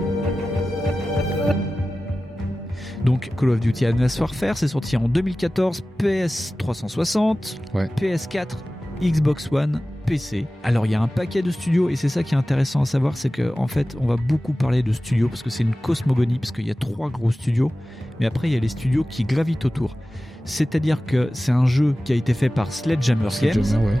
Donc Call of Duty Advanced Warfare, c'est sorti en 2014, PS 360, PS4, Xbox One, PC. Alors il y a un paquet de studios et c'est ça qui est intéressant à savoir, c'est que en fait on va beaucoup parler de studios parce que c'est une cosmogonie parce qu'il y a trois gros studios, mais après il y a les studios qui gravitent autour. C'est-à-dire que c'est un jeu qui a été fait par Sledgehammer, Games. Sledgehammer, ouais.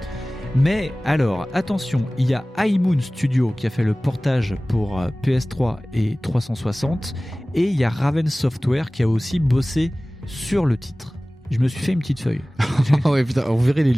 Mais alors, attention, il y a High Moon Studio qui a fait le portage pour euh, PS3 et 360, et il y a Raven Software qui a aussi bossé sur le titre. Je me suis fait une petite feuille. Ouais, putain, on verrait les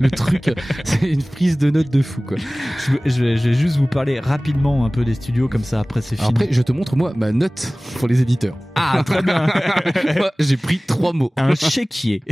le, truc, c'est une prise de notes de fou, quoi. Je, je vais, je vais juste vous parler rapidement un peu des studios, comme ça après c'est fini. Après, je te montre, moi, ma note pour les éditeurs. Ah, très bien. Moi, j'ai pris trois mots. Un chéquier.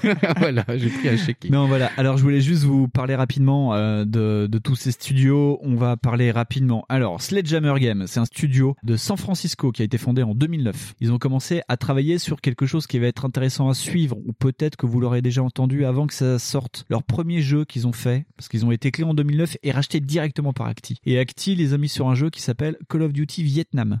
voilà, j'ai pris un chéquier. Non, voilà. Alors, je voulais juste vous parler rapidement euh, de, de tous ces studios. On va parler rapidement. Alors, Sledgehammer Games, c'est un studio de San Francisco qui a été fondé en 2009. Ils ont commencé à travailler sur quelque chose qui va être intéressant à suivre ou peut-être que vous l'aurez déjà entendu avant que ça sorte, leur premier jeu qu'ils ont fait, parce qu'ils ont été clés en 2009 et rachetés directement par Acti. Et Acti les a mis sur un jeu qui s'appelle Call of Duty Vietnam,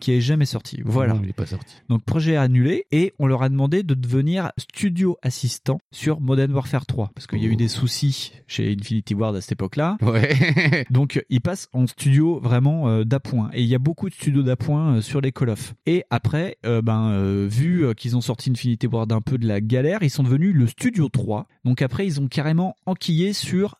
qui est jamais sorti. Voilà. Non, il est pas sorti. Donc projet annulé et on leur a demandé de devenir studio assistant sur Modern Warfare 3 parce qu'il y a eu des soucis chez Infinity Ward à cette époque-là. Ouais. Donc ils passent en studio vraiment euh, d'appoint et il y a beaucoup de studios d'appoint euh, sur les Call of. Et après, euh, ben vu qu'ils ont sorti Infinity Ward un peu de la galère, ils sont devenus le studio 3. Donc après ils ont carrément enquillé sur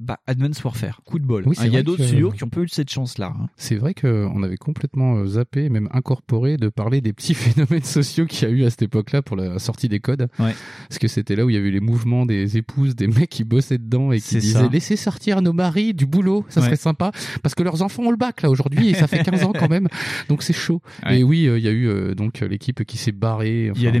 bah, Advanced Warfare. Coup de bol. Oui, Hein, il y a d'autres que- studios qui ont pas eu cette chance-là. hein. C'est vrai qu'on avait complètement euh, zappé, même incorporé, de parler des petits phénomènes sociaux qu'il y a eu à cette époque-là pour la sortie des codes. Parce que c'était là où il y avait eu les mouvements des épouses, des mecs qui bossaient dedans et qui disaient ça. laissez sortir nos maris du boulot, ça Ouais. serait sympa. Parce que leurs enfants ont le bac là aujourd'hui et ça fait 15 ans quand même. Donc c'est chaud. Ouais. Et oui, euh, il y a eu euh, donc l'équipe qui s'est barrée. Il y a des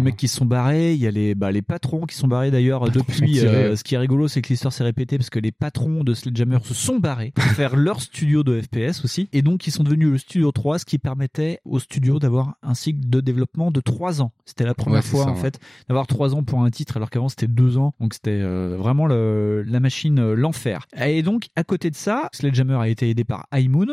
mecs qui se sont barrés, il y a les, bah, les patrons qui sont barrés d'ailleurs depuis. euh, ce qui est rigolo, c'est que l'histoire s'est répétée parce que les patrons de Sledgehammer se sont barrés pour faire leur studio de FPS aussi. Et donc, ils sont devenus le studio 3, ce qui permettait au studio d'avoir un cycle de développement de 3 ans. C'était la première Ouais, fois, ça, en ouais. fait, d'avoir 3 ans pour un titre alors qu'avant c'était 2 ans. Donc, c'était euh, vraiment le, la machine, euh, l'enfer. Et donc, à côté de ça, Sledgehammer a été aidé par High Moon.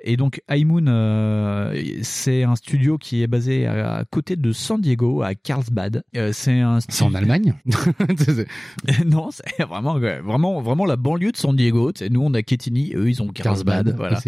Et donc, High Moon, euh, c'est un studio qui est basé à, à côté de San Diego, à Carlsbad. C'est un C'est en Allemagne? Non, c'est vraiment, vraiment, vraiment la banlieue de San Diego. Sais, nous, on a Kettini, eux, ils ont Carlsbad. Voilà.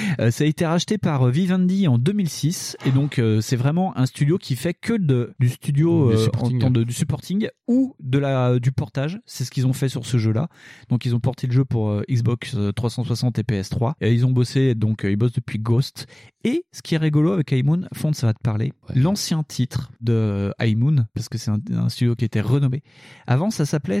Euh, ça a été racheté par euh, Vivendi en 2006 et donc euh, c'est vraiment un studio qui fait que de, du studio euh, en temps de, du supporting ou de la du portage. C'est ce qu'ils ont fait sur ce jeu-là. Donc ils ont porté le jeu pour Xbox euh, 360 et PS3 et ils ont bossé donc ils bossent depuis Ghost. Et ce qui est rigolo avec High Moon, Fond, ça va te parler. L'ancien titre de High Moon, parce que c'est un, un studio qui était renommé. Avant, ça s'appelait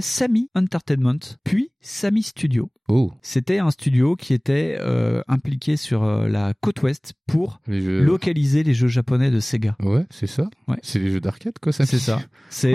Sammy Entertainment, puis Sammy Studio. Oh. C'était un studio qui était euh, impliqué sur euh, la côte ouest pour Les jeux- localiser les jeux japonais de Sega. Ouais, c'est ça. Ouais. C'est les jeux d'arcade, quoi, ça. C'est ça. C'est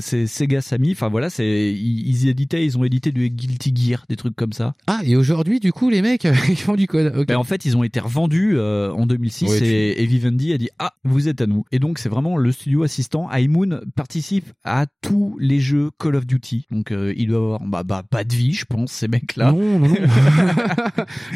c'est euh, Sega Sammy. Enfin voilà, c'est ils, ils éditaient, ils ont édité du Guilty Gear, des trucs comme ça. Ah, et aujourd'hui, du coup, les mecs, ils font du code. Ben, en fait, ils ont été revendus euh, en 2006 Ouais, tu- et, Vivendi a dit ah vous êtes à nous. Et donc c'est vraiment le studio assistant. High Moon participe à tous les jeux Call of Duty. Donc euh, il doit avoir bah, bah pas de vie, je pense ces mecs là. Non, non, non.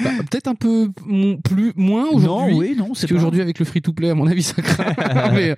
Bah, Peut-être un peu plus moins aujourd'hui. Non, oui, non, c'est qu'aujourd'hui, avec le free-to-play, à mon avis, ça craint. Mais, euh,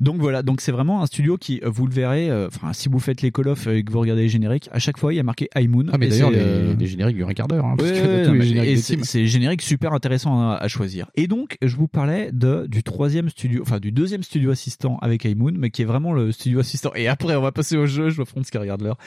donc voilà, donc c'est vraiment un studio qui, euh, vous le verrez, euh, enfin si vous faites les Call of et que vous regardez les génériques, à chaque fois il y a marqué High Moon. Ah, mais d'ailleurs, les, euh, les génériques durent un quart d'heure. Hein, Ouais, c'est générique super intéressant à, à choisir. Et donc, je vous parlais de du troisième studio, enfin du deuxième studio assistant avec High Moon, mais qui est vraiment le studio assistant. Et après, on va passer au jeu. Je vois Franz qui regarde l'heure.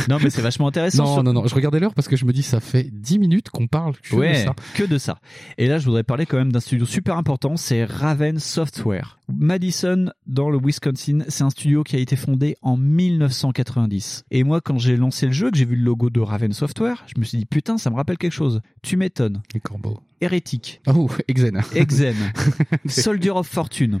Non, mais c'est vachement intéressant. Non, sur- non, non, je regardais l'heure parce que je me dis, ça fait 10 minutes qu'on parle que de ça. que de ça. Et là, je voudrais parler quand même d'un studio super important, c'est Raven Software. Madison, dans le Wisconsin, c'est un studio qui a été fondé en 1990. Et moi, quand j'ai lancé le jeu, que j'ai vu le logo de Raven Software, je me suis dit, putain, ça me rappelle quelque chose. Tu m'étonnes. Les corbeaux. Hérétique. Oh, Exen. Exen. Soldier of Fortune.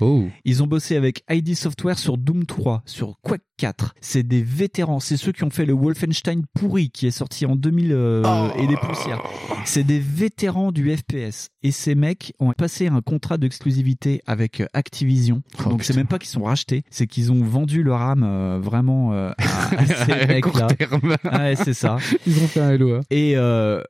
Oh. Ils ont bossé avec ID Software sur Doom 3, sur Quake 4. C'est des vétérans. C'est ceux qui ont fait le Wolfenstein pourri qui est sorti en 2000 euh, Oh. et des poussières. C'est des vétérans du FPS. Et ces mecs ont passé un contrat d'exclusivité avec euh, Activision. Oh, Donc c'est même pas qu'ils sont rachetés, c'est qu'ils ont vendu leur âme euh, vraiment euh, à, à ces À mecs-là. court terme. Ouais, c'est ça. Ils ont fait un LOA. Et euh,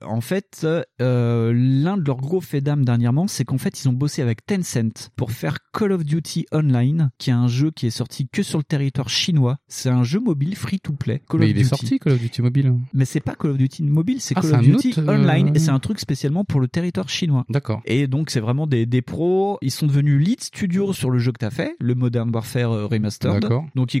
en fait, euh, l'un de leurs gros faits d'âme dernièrement, c'est qu'en fait, ils ont bossé avec Tencent pour faire Call of Duty Online, qui est un jeu qui est sorti que sur le territoire chinois. C'est un jeu mobile free-to-play. Call Mais of il est Duty. sorti, Call of Duty Mobile. Mais c'est pas Call of Duty mobile, c'est Ah, Call of Duty autre, euh, Online, et c'est un truc spécialement pour le territoire chinois. D'accord. Et donc c'est vraiment des, des pros. Ils sont devenus lead studio sur le jeu que t'as fait, le Modern Warfare euh, Remastered. D'accord. Donc ils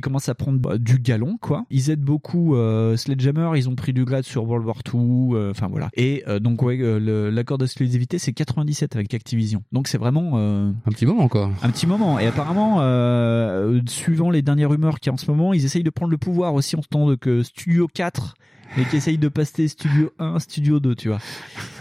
commencent à prendre bah, du galon, quoi. Ils aident beaucoup euh, Sledgehammer. Ils ont pris du grade sur World War II. euh, Enfin voilà. Et donc ouais, euh, le- l'accord d'exclusivité c'est 97 avec Activision. Donc c'est vraiment euh, Un petit moment encore. un petit moment. Et apparemment, euh, suivant les dernières rumeurs qu'il y a en ce moment, ils essayent de prendre le pouvoir aussi en ce temps de que Studio 4 et qui essayent de passer Studio 1, Studio 2, tu vois.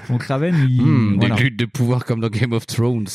Donc Raven, il, voilà. Des luttes de pouvoir comme dans Game of Thrones.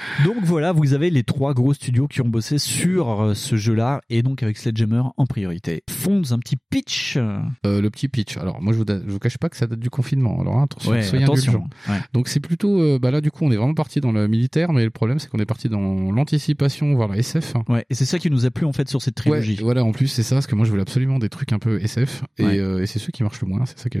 Donc voilà, vous avez les trois gros studios qui ont bossé sur euh, ce jeu-là, et donc avec Sledgehammer en priorité. Fonds, un petit pitch. Euh, le petit pitch. Alors moi je vous, je vous cache pas que ça date du confinement. Alors hein, attention, Ouais, soyez attention. Ouais. Donc c'est plutôt, euh, bah là du coup on est vraiment parti dans le militaire, mais le problème c'est qu'on est parti dans l'anticipation, voire la SF. Ouais, et c'est ça qui nous a plu en fait sur cette trilogie. Ouais, voilà, en plus c'est ça, parce que moi je voulais absolument des trucs un peu SF, euh, et c'est ceux qui marchent le moins, c'est ça qui est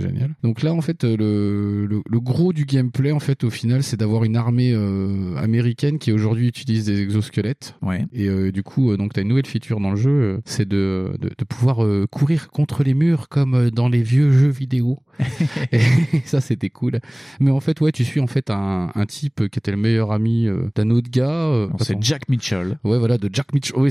génial. Donc là en fait euh, le, le, le gros du gameplay en fait au final c'est d'avoir une armée euh, américaine qui aujourd'hui utilise des exosquelettes. Ouais. Et euh, du coup donc t'as une nouvelle feature dans le jeu, c'est de, de, de pouvoir courir contre les murs comme dans les vieux jeux vidéo. et ça c'était cool. Mais en fait ouais tu suis en fait un, un type qui était le meilleur ami euh, d'un autre gars. euh, c'est. Jack Mitchell. Ouais voilà de Jack Mitchell. Oui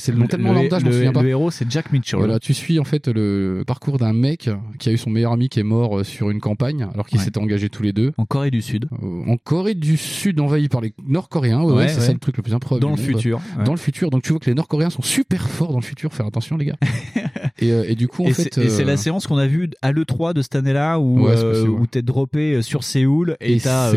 c'est le nom tellement le, lambda je m'en souviens pas. le héros, c'est Jack Mitchell. Voilà, tu suis en fait le parcours d'un mec qui a eu son meilleur ami qui est mort euh, sur une campagne alors qu'ils Ouais. s'étaient engagés tous les deux. En Corée du Sud. Euh, en Corée du Sud envahie par les Nord-Coréens, ouais, c'est ouais. ça le truc le plus improbable. Dans le futur. Dans le futur, donc tu vois que les Nord-Coréens sont super forts dans le futur, faire attention les gars. et, euh, et du coup en et fait, c'est et c'est la séance qu'on a vue à l'E3 de cette année-là où, Ouais, c'est euh, ouais. où t'es droppé euh, sur Séoul et Et t'as c'est-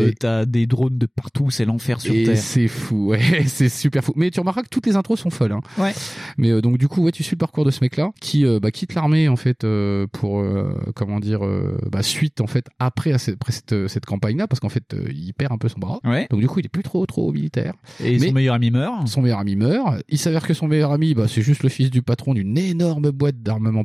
euh, t'as des drones de partout, c'est l'enfer sur et Terre. c'est fou, ouais, c'est super fou. Mais tu remarqueras que toutes les intros sont folles. Hein. Ouais. Mais euh, donc du coup, ouais, tu suis le parcours de ce mec-là qui euh, bah, quitte l'armée en fait euh, pour euh, comment dire euh, bah, suite en fait après, à cette, après cette, cette campagne-là parce qu'en fait euh, il perd un peu son bras. Ouais. Donc du coup, il est plus trop trop militaire. Et Mais son meilleur ami meurt. Son meilleur ami meurt. Il s'avère que son meilleur ami, bah, c'est juste le fils du patron d'une énorme boîte d'armement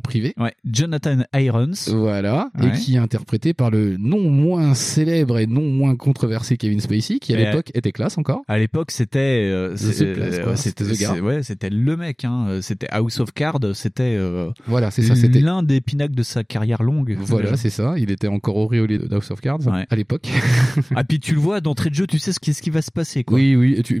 privé. Ouais, Jonathan Irons. Voilà, Ouais. et qui est interprété par le non moins célèbre et non moins controversé Kevin Spacey, qui à Et, l'époque était classe encore. À l'époque, c'était euh, euh, C'était ouais, c'était le mec hein, euh, c'était House of Cards, c'était euh, Voilà, c'est ça, c'était- l'un des pinacles de sa carrière longue. Voilà, c'est ça. Il était encore auréolé de House of Cards à l'époque. ah puis tu le vois d'entrée de jeu, tu sais ce qui, ce qui va se passer quoi. Oui, oui, tu-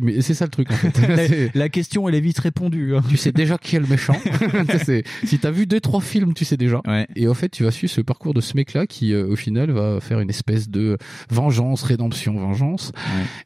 mais c'est ça le truc en fait. la, question elle est vite répondue. hein. tu sais déjà qui est le méchant. Si t'as vu deux trois films, tu sais déjà. Et en fait, tu vas suivre ce parcours de ce mec-là qui, euh, au final, va faire une espèce de vengeance, rédemption, vengeance.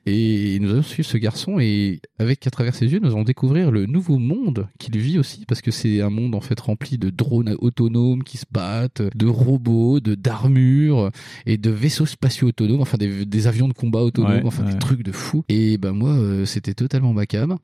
Et nous allons suivre ce garçon et avec à travers ses yeux, nous allons découvrir le nouveau monde qu'il vit aussi parce que c'est un monde en fait rempli de drones autonomes qui se battent, de robots, de d'armures et de vaisseaux spatiaux autonomes, enfin des, des avions de combat autonomes, Ouais, enfin ouais. des trucs de fou. Et ben moi, euh, c'était totalement ma cam.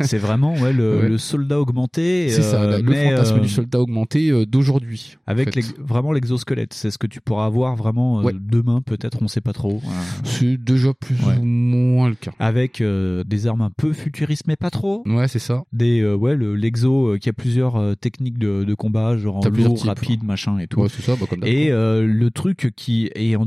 c'est vraiment ouais, le, soldat augmenté. C'est ça, euh, le fantasme euh, du soldat augmenté d'aujourd'hui. en Avec fait. l'ex- vraiment l'exosquelette, c'est ce que tu pourras avoir vraiment euh, Ouais. demain, peut-être, on sait pas trop. C'est déjà plus Ouais. ou moins le cas. Avec euh, des armes un peu futuristes, mais pas trop. Ouais, c'est ça. Des euh, ouais, le- l'exo euh, qui a plusieurs euh, techniques de, de combat, genre plusieurs lourd, types. rapide, machin et tout. Ouais, c'est ça, bah, comme et euh, le truc qui et en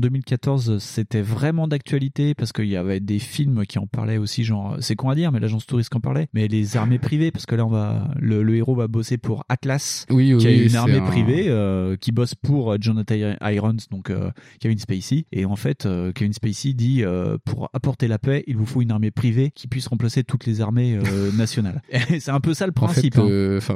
2014, c'était vraiment d'actualité parce qu'il y avait des films qui en parlaient aussi, genre c'est con à dire, mais l'agence touriste en parlait, mais les armées privées parce que là on va le, le héros va bosser pour Atlas, Oui, qui a oui, une armée un- privée euh, qui bosse pour Jonathan Irons, donc euh, Kevin Spacey. Et en fait, euh, Kevin Spacey dit euh, pour apporter la paix, il vous faut une armée privée qui puisse remplacer toutes les armées nationales. C'est un peu ça le En principe. hein. enfin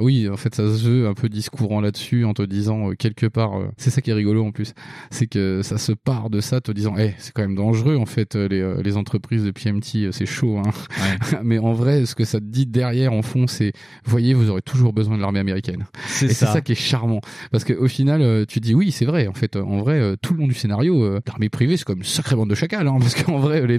oui, en fait, ça se veut un peu discourant là-dessus en te disant quelque part, c'est ça qui est rigolo en plus, c'est que ça se part de ça te disant, eh, c'est quand même dangereux en fait les, les entreprises de PMT, c'est chaud, hein. Mais en vrai, ce que ça te dit derrière en fond, c'est, voyez, vous aurez toujours besoin de l'armée américaine. C'est ça. ça qui est charmant, parce qu'au final, tu dis oui, c'est vrai. En fait, en vrai, euh, tout le long du scénario, euh, l'armée privée, c'est comme une sacrée bande de chacals, hein, parce qu'en vrai, euh, les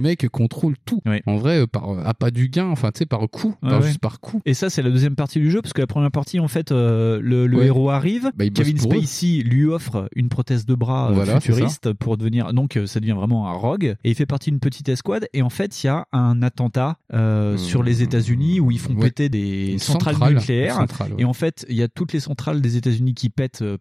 mecs contrôlent tout. En vrai, euh, par euh, à pas du gain, enfin, tu sais, par coup, Ouais, par- ouais. juste par coup. Et ça, c'est la deuxième partie du jeu, parce que la première partie, en fait, euh, le, le Ouais. héros arrive, Bah, Kevin. Spacey lui offre une prothèse de bras euh, Voilà, futuriste pour devenir, donc euh, ça devient vraiment un rogue, et il fait partie d'une petite escouade, et en fait, il y a un attentat euh, sur les États-Unis où ils font péter des centrales centrale, nucléaires, centrale, et en fait, il y a toutes les centrales des États-Unis qui pètent euh,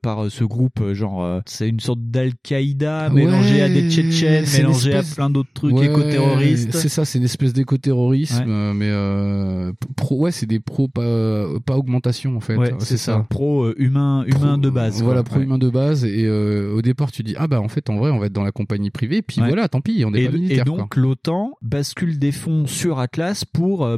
par euh, ce groupe, euh, genre, euh, c'est une sorte d'Al-Qaïda mélangé à des Tchétchènes, mélangé espèce- à plein d'autres trucs Ouais, éco-terroristes. C'est ça, c'est une espèce d'éco-terrorisme, Ouais. euh, mais euh, pro, ouais, c'est des pros pas, pas augmentation en fait. C'est ça. Pro euh, humain, humain de base. Voilà, quoi. pro humain de base. Et euh, au départ, tu dis ah bah en fait en vrai on va être dans la compagnie privée. Puis voilà, tant pis, on est et, pas et militaire. donc quoi. l'OTAN bascule des fonds sur Atlas pour euh,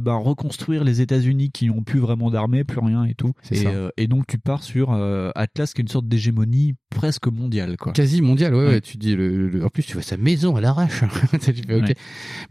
ben, reconstruire les États-Unis qui n'ont plus vraiment d'armée, plus rien et tout. Et, ça. euh, et donc tu pars sur euh, Atlas qui est une sorte d'hégémonie presque mondiale quoi. Quasi mondial, ouais, ouais. Ouais. Tu dis le, le- en plus tu vois sa maison à l'arrache. tu fais ok. Ouais.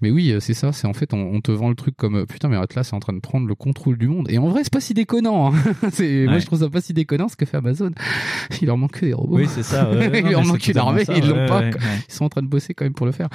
Mais oui, euh, c'est ça. C'est en fait on, on te vend le truc comme euh, putain mais Atlas est en train de prendre le contrôle du monde. Et en vrai c'est pas si déconnant. hein. c'est moi je trouve ça pas si déconnant ce que fait Amazon. Il leur manque que des robots. Oui, c'est ça, Il non, leur manque une armée, ça, ils l'ont pas. Ils sont en train de bosser quand même pour le faire.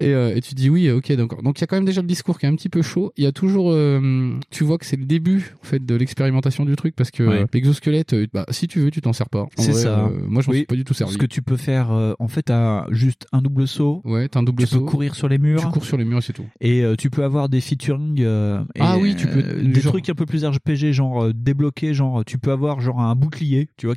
Et, euh, et tu dis oui, ok. Donc donc il y a quand même déjà le discours qui est un petit peu chaud. Il y a toujours, euh, tu vois que c'est le début en fait de l'expérimentation du truc parce que l'exosquelette, bah si tu veux, tu t'en sers pas. C'est ça. moi, je m'en suis pas du tout servi. Ce que tu peux faire, euh, en fait, t'as juste un double saut. Ouais, t'as un double tu saut. peux courir sur les murs. Tu cours sur les murs et c'est tout. Et euh, tu peux avoir des featuring. euh, et, Ah oui, tu peux- des genre- trucs un peu plus RPG, genre débloquer, genre tu peux avoir genre un bouclier, tu vois,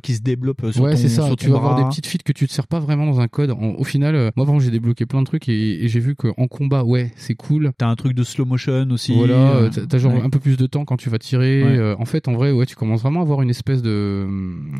qui se développe sur ouais, ton c'est ça. sur Tu ton vas avoir des petites feats que tu te sers pas vraiment dans un code. En- au final, moi, exemple, j'ai débloqué plein de trucs et, et j'ai vu qu'en combat, ouais, c'est cool. T'as un truc de slow motion aussi. Voilà, t'as genre ouais. un peu plus de temps quand tu vas tirer. Ouais. En fait, en vrai, ouais, tu commences vraiment à avoir une espèce de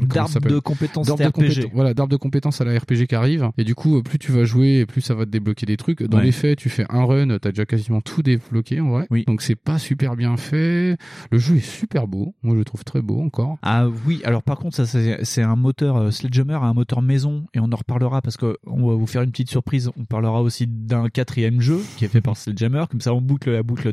D'arbre de compétences D'arbre de RPG. compétences- Voilà, d'arbre de compétences à la RPG qui arrive. Et du coup, plus tu vas jouer, plus ça va te débloquer des trucs. Dans Ouais. les faits, tu fais un run, t'as déjà quasiment tout débloqué en vrai. Donc c'est pas super bien fait. Le jeu est super beau. Moi, je le trouve très beau encore. Ah oui, alors par contre, ça c'est un moteur euh, Sledgehammer, un moteur maison, et on en reparlera parce que on va vous faire une petite surprise. On parlera aussi d'un quatrième jeu qui est fait par Sledgehammer, comme ça on boucle la boucle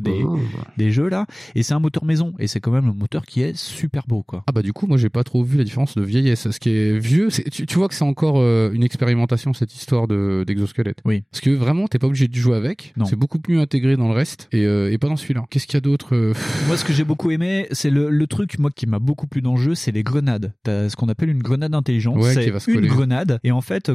des, Oh. des jeux là. Et c'est un moteur maison, et c'est quand même un moteur qui est super beau quoi. Ah bah du coup moi j'ai pas trop vu la différence de vieillesse. Ce qui est vieux, c'est tu, tu vois que c'est encore euh, une expérimentation cette histoire de d'exosquelette. Oui. Parce que vraiment t'es pas obligé de jouer avec. C'est beaucoup mieux intégré dans le reste et, euh, et pas dans celui-là. Qu'est-ce qu'il y a d'autre euh, Moi, ce que j'ai beaucoup aimé, c'est le, le truc moi qui m'a beaucoup plu dans le jeu, c'est les grenades. T'as ce qu'on appelle une grenade intelligente. Ouais, c'est une grenade, et en fait,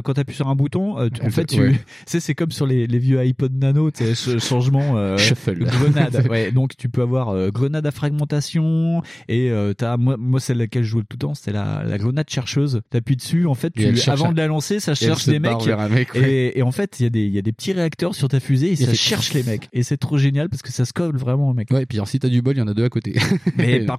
quand t'appuies sur un bouton, euh, tu- en fait, tu, ouais. sais, c'est comme sur les, les vieux iPod Nano, tu sais, ce changement euh, Shuffle. grenade. ouais, donc tu peux avoir euh, grenade à fragmentation et t'as moi, moi celle laquelle je jouais tout le temps, c'était la, la grenade chercheuse. T'appuies dessus, en fait, tu, avant de la lancer, ça cherche des mecs. mec, ouais. et, et en fait, il y a des il y a des petits réacteurs sur ta fusée et ça cherche les mecs. Et c'est trop génial parce que ça se colle vraiment au mec. Ouais, et puis alors si t'as du bol, il y en a deux à côté. Mais par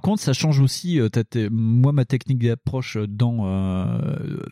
contre, ça change aussi. euh, moi, ma technique d'approche dans euh,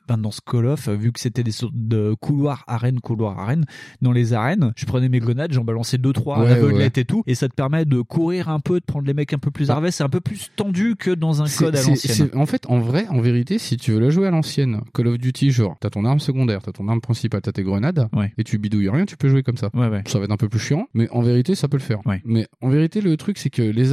ben, dans ce Call of, vu que c'était des sortes de couloirs arène, couloirs arène, dans les arènes, je prenais mes grenades, j'en balançais deux trois à Ouais, l'aveuglette ouais. et tout, et ça te permet de courir un peu, de prendre les mecs un peu plus Bah. arvés. C'est un peu plus tendu que dans un code à l'ancienne. En fait, en vrai, en vérité, si tu veux la jouer à l'ancienne, Call of Duty, genre, t'as ton arme secondaire, t'as ton arme principale, t'as tes grenades, et tu bidouilles rien, tu peux jouer comme ça. Ça va être un peu plus chiant, mais en vérité, ça peut le faire. Mais en vérité, le truc, c'est que les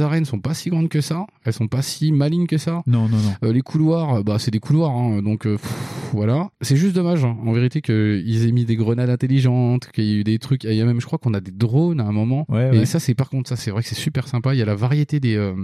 arènes sont pas si grandes que ça, elles sont pas si malignes que ça. Non, non, non. Euh, les couloirs, bah, c'est des couloirs, hein, donc euh, pff, voilà. C'est juste dommage, hein, en vérité, qu'ils aient mis des grenades intelligentes, qu'il y ait eu des trucs. Il y a même, je crois qu'on a des drones à un moment. Ouais, et ouais. ça, c'est par contre, ça, c'est vrai que c'est super sympa. Il y a la variété des. euh,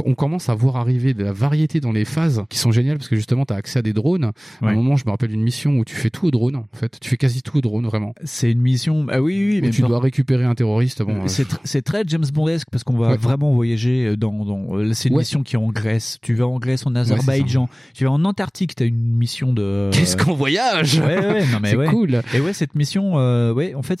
on commence à voir arriver de la variété dans les phases qui sont géniales parce que justement, tu as accès à des drones. À un moment, je me rappelle d'une mission où tu fais tout au drone, en fait. Tu fais quasi tout au drone, vraiment. C'est une mission. Ah oui, oui, Où mais tu dois récupérer un terroriste. Bon, euh, c'est tr- c'est très James Bondesque parce qu'on va vraiment voyager dans. dans euh, c'est une mission qui est en Grèce. Tu vas en Grèce, en. Azerbaïdjan. tu vas en Antarctique. T'as une mission de. Qu'est-ce qu'on voyage Ouais, ouais, non mais C'est ouais. cool. Et ouais, cette mission, euh, ouais, en fait,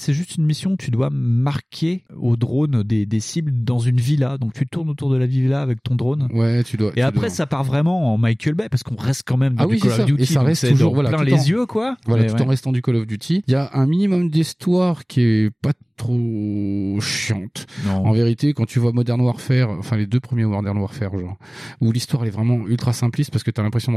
c'est juste une mission. Tu dois marquer au drone des, des cibles dans une villa. Donc tu tournes autour de la villa avec ton drone. Ouais, tu dois. Et tu après, dois- ça part vraiment en Michael Bay parce qu'on reste quand même dans Ah du oui, Call c'est of ça. Duty. Et ça donc reste toujours voilà, plein les en- yeux, quoi. Voilà, Mais tout ouais. en restant du Call of Duty. Il y a un minimum d'histoire qui est pas trop chiante. Non. En vérité, quand tu vois Modern Warfare, enfin les deux premiers Modern Warfare, genre, où l'histoire est vraiment ultra simpliste parce que t'as l'impression de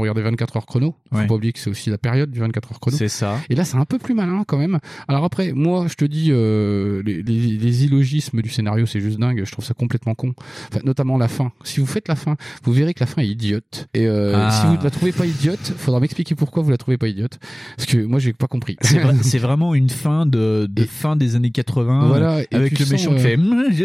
regarder 24 heures chrono. Faut Ouais. pas oublier que c'est aussi la période du 24 heures chrono. C'est ça. Et là, c'est un peu plus malin quand même. Alors après, moi, je te dis, euh, les, les, les illogismes du scénario, c'est juste dingue. Je trouve ça complètement con. Enfin, notamment la fin. Si vous faites la fin, vous verrez que la fin est idiote. Et euh, Ah. si vous ne la trouvez pas idiote, faudra m'expliquer pourquoi vous la trouvez pas idiote. Parce que moi, j'ai pas compris. C'est vrai- c'est vraiment une fin de, de fin des années 80 Voilà, et avec le méchant qui euh, fait Hum, je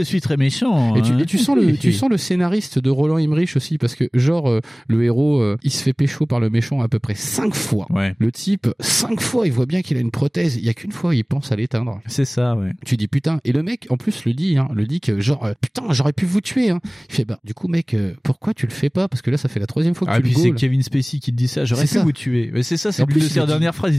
suis très méchant Et tu, hein. et tu sens le, tu sens le scénariste de Roland Emmerich aussi parce que genre euh, le héros euh, il se fait pécho par le méchant à peu près cinq fois. Le type cinq fois il voit bien qu'il a une prothèse. Il y a qu'une fois il pense à l'éteindre. C'est ça ouais. Tu dis putain et le mec en plus le dit hein, le dit que genre putain j'aurais pu vous tuer. Hein. Il fait bah du coup mec pourquoi tu le fais pas? Parce que là ça fait la troisième fois que Ah, tu puis le c'est. Kevin Spacey qui te dit ça, j'aurais pu ça. vous tuer. Mais c'est ça, c'est de sa dernière phrase, il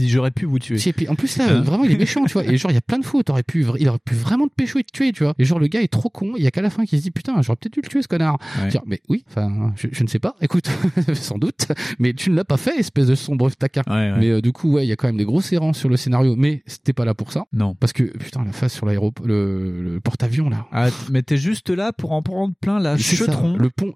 dit j'aurais pu vous tuer. Et puis en plus là, vraiment il est méchant, tu vois. Et genre il y a plein de fois où t'aurais pu, il aurait pu vraiment te pécho et te tuer, tu vois. Et genre le gars est trop con. Il y a qu'à la fin qu'il se dit putain j'aurais peut-être dû le tuer ce connard. Ouais. Dire, mais oui, enfin je, je ne sais pas. Écoute, sans doute, mais tu ne l'as pas fait espèce de sombre taquin. ouais. Mais euh, du coup ouais il y a quand même des grosses errances sur le scénario, mais c'était pas là pour ça. Non. Parce que putain la phase sur l'aéroport, le, le porte-avions là. Ah, mais t'es juste là pour en prendre plein la chetron. Le pont,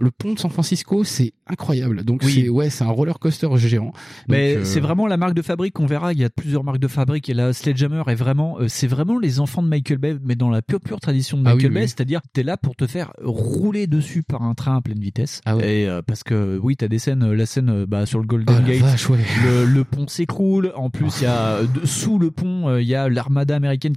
le pont de San Francisco, c'est incroyable. Donc Oui. c'est ouais, c'est un roller coaster géant. Mais euh, c'est vraiment la marque de fabrique. On verra, il y a plusieurs marques de fabrique. Et là, Sledgehammer est vraiment, euh, c'est vraiment les enfants de Michael Michael Bay, mais dans la pure pure tradition de Ah oui, Michael oui. Bay, c'est-à-dire t'es là pour te faire rouler dessus par un train à pleine vitesse. Ah. Et euh, parce que oui, t'as des scènes, euh, la scène euh, bah, sur le Golden Oh Gate, vache, ouais. le, le pont s'écroule. En plus, il y a euh, de- sous le pont, euh, il y a l'armada américaine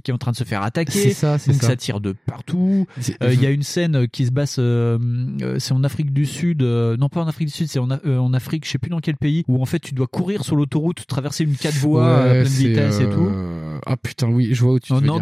qui est en train de se faire attaquer. C'est ça, c'est Donc ça. ça tire de partout. Euh, Il y a une scène qui se passe, euh, euh, c'est en Afrique du Sud, euh, non pas en Afrique du Sud, c'est en, euh, Afrique, je sais plus dans quel pays, où en fait tu dois courir sur l'autoroute, traverser une quatre voies à pleine vitesse et tout. euh, Ah putain, oui, je vois où tu En dire.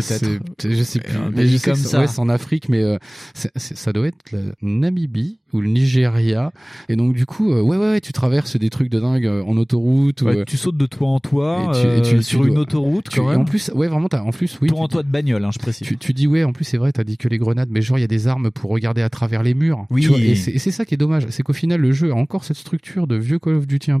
Peut-être. Je sais plus. Un mais je sais que ça. Ouais, c'est en Afrique, mais euh, ça doit être la Namibie ou le Nigeria. Et donc du coup, euh, ouais, ouais, ouais, tu traverses des trucs de dingue euh, en autoroute. Ouais, ou, euh, tu sautes de toit en toit et tu- et tu- tu sur dois- une autoroute quand et même. en plus, ouais, vraiment, t'as, en plus, oui. toit en toit de bagnole, hein, je précise. tu, dis ouais en plus c'est vrai t'as dit que les grenades mais genre il y a des armes pour regarder à travers les murs Oui. Vois, et c'est ça qui est dommage c'est qu'au final le jeu a encore cette structure de vieux Call of Duty un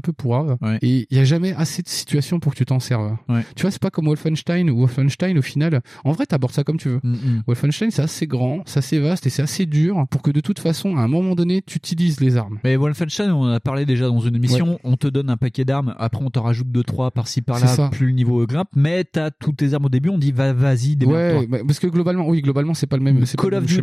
peu pourrave Ouais. et il y a jamais assez de situations pour que tu t'en serves Ouais. tu vois c'est pas comme Wolfenstein où Wolfenstein au final en vrai t'abordes ça comme tu veux Mm, mm. Wolfenstein c'est assez grand c'est assez vaste et c'est assez dur pour que de toute façon à un moment donné tu utilises les armes Mais Wolfenstein, on en a parlé déjà dans une émission, on te donne un paquet d'armes, après on t'en rajoute deux trois par-ci C'est ça. par-là, plus le niveau grimpe, mais t'as toutes tes armes au début, on dit va vas-y, démerde-toi. ouais bah, parce que globalement oui globalement c'est pas le même Call of schéma.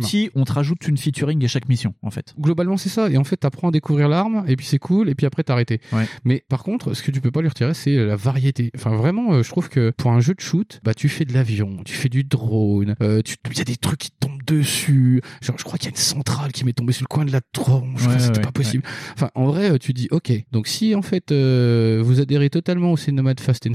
Duty, on te rajoute une featuring à chaque mission, en fait. globalement c'est ça et en fait t'apprends à découvrir l'arme et puis c'est cool et puis après t'arrêter Ouais. mais par contre ce que tu peux pas lui retirer c'est la variété enfin vraiment euh, je trouve que pour un jeu de shoot bah tu fais de l'avion tu fais du drone euh, il y a des trucs qui te tombent dessus genre je crois qu'il y a une centrale qui m'est tombée sur le coin de la tronche Ouais, c'était ouais, pas possible enfin en vrai euh, tu dis ok donc si en fait euh, vous adhérez totalement au cinéma de Fast and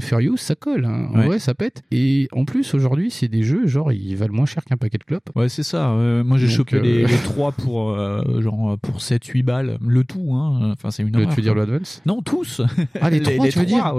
Furious ça colle hein. en vrai ça pète et en plus aujourd'hui c'est des jeux genre ils valent moins cher qu'un paquet de clopes Ouais, c'est ça. euh, moi, j'ai chopé euh, les, les trois pour euh, genre pour 7 8 balles, le tout hein. Enfin, c'est une Le- horreur, tu veux dire le Advance? Non, tous. Ah les, trois, tu veux dire? Ah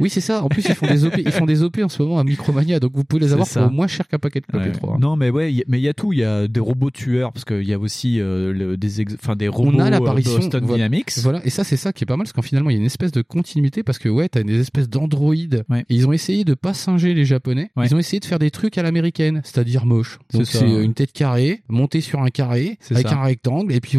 oui. c'est ça. En plus, ils font des OP, ils font des OP en ce moment à Micromania, donc vous pouvez les avoir pour moins cher qu'un paquet de clopes les trois. hein. Non, mais ouais, y a- mais il y a tout. Il y a des robots tueurs parce qu'il y a aussi euh, le- des, ex- enfin des robots On a euh, l'apparition Boston voilà, Dynamics. Voilà, et ça c'est ça qui est pas mal parce qu'en finalement il y a une espèce de continuité parce que ouais, t'as des espèces d'androïdes. Ouais. Et ils ont essayé de pas singer les japonais. Ouais. Ils ont essayé de faire des trucs à l'américaine, c'est-à-dire moche. Donc C'est euh, une tête carrée, montée sur un carré avec ça. un rectangle et puis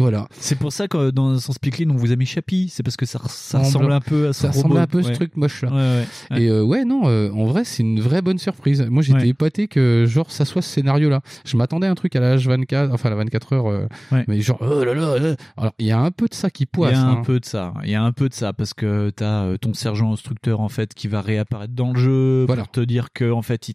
voilà. C'est pour ça que dans Sens Pickling, on vous a mis Chappie. C'est parce que ça, ça Semble- ressemble un peu à ce Ça ressemble un peu à ce Ouais. truc moche là. Ouais, ouais, ouais. Et euh, ouais, non, euh, en vrai, c'est une vraie bonne surprise. Moi, j'étais Ouais. épaté que genre ça soit ce scénario-là. Je m'attendais à un truc à la H24, enfin à la 24 heures, euh, Ouais. mais genre oh là là. là. Alors il y a un peu de ça qui Il poisse. y a un hein. peu de ça. Il y a un peu de ça parce que t'as euh, ton sergent instructeur en fait qui va réapparaître dans le jeu Voilà. pour te dire que en fait il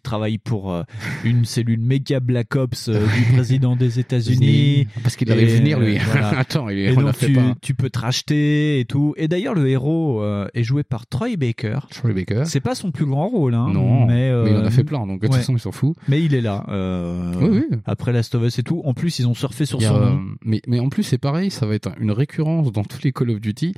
travaille pour euh, une cellule méga Black Ops euh, du président des États-Unis. Parce qu'il Et, venir lui. euh, voilà. Attends, il est, on donc fait tu, pas. tu peux te racheter et tout. Et d'ailleurs le héros euh, est joué par Troy Baker. Troy Baker. C'est pas son plus grand rôle, hein, Non, mais, euh, mais il en a fait plein, donc de toute ouais. façon il s'en fout. Mais il est là. euh, Oui, oui. Après Last of Us et tout. En plus ils ont surfé sur Il son euh, nom. mais, mais en plus c'est pareil, ça va être une récurrence dans tous les Call of Duty.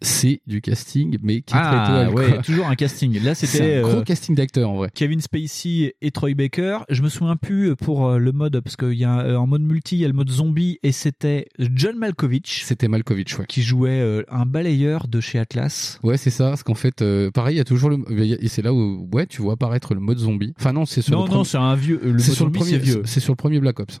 C'est du casting, mais qui est Ah très étoile, ouais, toujours un casting. Là c'était un gros euh, casting d'acteurs en vrai. Kevin Spacey et Troy Baker. Je me souviens plus pour euh, le mode parce qu'il y a euh, en mode multi, il y a le mode zombie et c'était John Malkovich C'était Malkovich, ouais. qui jouait euh, un balayeur de chez Atlas. Ouais, c'est ça. Parce qu'en fait, euh, pareil, il y a toujours le. Et c'est là où, ouais, tu vois apparaître le mode zombie. Enfin, non, c'est sur Non le non, premier- c'est un vieux. euh, Le c'est mode sur le premier, c'est vieux. c'est sur le premier Black Ops.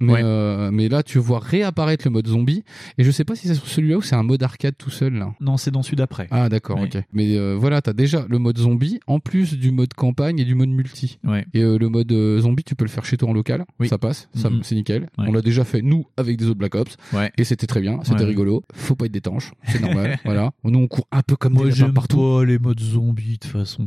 Mais, Ouais. euh, mais là, tu vois réapparaître le mode zombie. Et je sais pas si c'est sur celui-là ou c'est un mode arcade tout seul là. Non, c'est dans celui d'après. Ah d'accord, Ouais. ok. Mais euh, voilà, t'as déjà le mode zombie en plus du mode campagne et du mode multi. Ouais. Et euh, le mode euh, zombie, tu peux le faire chez toi en local, Oui. ça passe, ça, Mhm. c'est nickel. Ouais. On l'a déjà fait nous avec des autres Black Ops Ouais. et c'était très bien, c'était rigolo. Faut pas être d'étanche, c'est normal. voilà. Nous on court un peu comme Moi j'aime partout. pas les modes zombies de toute façon,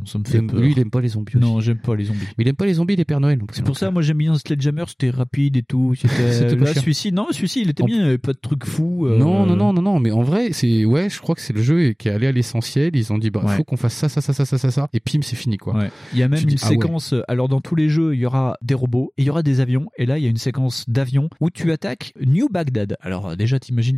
ça me fait aime- peur. lui, il aime pas les zombies. aussi. Non, j'aime pas les zombies. Mais il aime pas les zombies, les Pères Noël. C'est pour ça, moi j'aime bien Sledgehammer, c'était rapide et tout. C'était là, celui-ci, non, celui-ci il était En- bien, il avait pas de trucs euh, Non, non, non, non, non, mais en vrai, c'est, ouais, je crois que c'est le jeu qui est allé à l'essentiel. Ils ont dit, bah, Ouais. faut qu'on fasse ça, ça, ça, ça, ça, ça, ça, et pim, c'est fini, quoi. Ouais. Il y a même Tu une dis, ah ouais. séquence. euh, Alors dans tous les jeux, il y aura des robots et il y aura des avions. Et là, il y a une séquence d'avions où tu attaques New Baghdad. Alors euh, déjà, t'imagines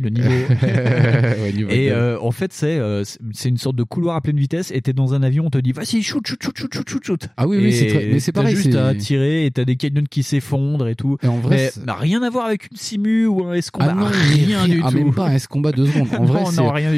le niveau. Et euh, en fait, c'est c'est- une sorte de couloir à pleine vitesse. Et t'es dans un avion, on te dit vas-y shoot shoot shoot shoot shoot shoot. Ah oui, oui, Et c'est très- mais c'est pareil, Juste à tirer et t'as des canyons qui s'effondrent et tout. Et en vrai, mais rien à voir avec une simu ou un escombat. Ah rien, rien du ah, tout. même pas un S-combat deux secondes. En vrai,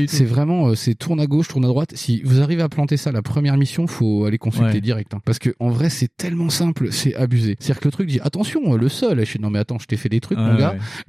c'est vraiment, euh, c'est tourne à gauche, tourne à droite. Si vous arrivez à planter ça la première mission, faut aller consulter Ouais. direct. hein. Parce que en vrai, c'est tellement simple, c'est abusé. C'est-à-dire que le truc dit attention, euh, le sol. Et je suis non mais attends, je t'ai fait des trucs, mon Ouais, gars.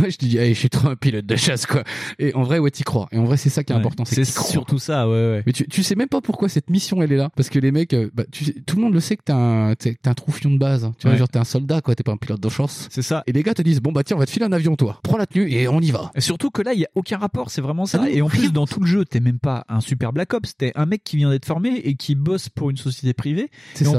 Moi, je te dis, hey, je suis trop un pilote de chasse quoi. Et en vrai, ouais, t'y crois. Et en vrai, c'est ça qui est Ouais. important, c'est surtout ça, ouais, ouais. Mais tu, tu sais même pas pourquoi cette mission elle est là parce que les mecs euh, bah, tu sais, tout le monde le sait que t'es un t'es, un troufion de base tu vois Ouais. genre t'es un soldat quoi t'es pas un pilote de chasse C'est ça. et les gars te disent bon bah tiens on va te filer un avion toi prends la tenue et on y va Et surtout que là, il y a aucun rapport, c'est vraiment ça. Ah non, et en plus, dans tout le jeu, t'es même pas un super Black Ops, t'es un mec qui vient d'être formé et qui bosse pour une société privée. C'est Et en ça.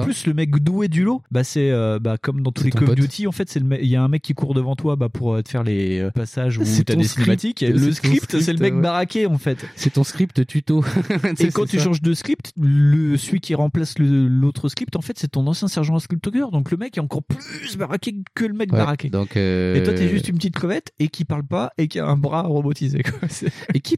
plus, le mec doué du lot, bah c'est euh, bah comme dans tous les Call of. Duty, en fait, c'est le me- il y a un mec qui court devant toi bah pour euh, te faire les euh, passages où C'est t'as ton des script. cinématiques. Le ton script, script, c'est le mec ouais. baraqué en fait. c'est ton script tuto Et quand tu changes de script, le celui qui remplace l'autre script, en fait, c'est ton ancien sergent scriptographe. Donc le mec est encore plus baraqué que le mec Ouais, baraqué. donc euh, Et toi, t'es juste une petite crevette et qui parle pas et qui a un bras robotisé. Quoi. Et qui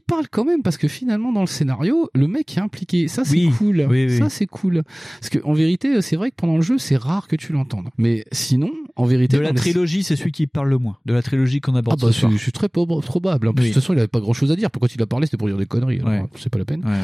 parle quand même parce que finalement dans le scénario le mec est impliqué ça c'est Oui. cool Oui, oui. ça c'est cool parce que en vérité c'est vrai que pendant le jeu c'est rare que tu l'entendes mais sinon en vérité De la trilogie, c'est celui qui parle le moins. De la trilogie qu'on Ah aborde bah ce soir. c'est c'est très prob- probable. En plus, Oui. De toute façon, il avait pas grand chose à dire. Pourquoi il a parlé C'était pour dire des conneries. Ouais. C'est pas la peine. Ouais.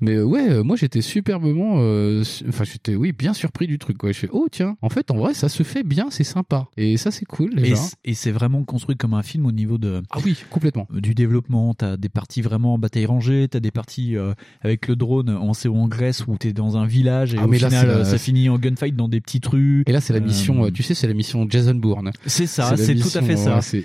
Mais euh, ouais, euh, moi j'étais superbement, euh, enfin j'étais oui bien surpris du truc. Quoi. Je fais oh tiens, en fait en vrai ça se fait bien, c'est sympa. Et ça c'est cool déjà. Et c'est vraiment construit comme un film au niveau de Ah oui, complètement. du développement. T'as des parties vraiment en bataille rangée, t'as des parties euh, avec le drone en CO en Grèce où t'es dans un village et Ah, au mais final euh, ça finit en gunfight dans des petites rues. Et là c'est la Euh, mission, euh, tu sais, c'est la mission Jason Bourne. C'est ça, c'est tout à fait ça. ouais, c'est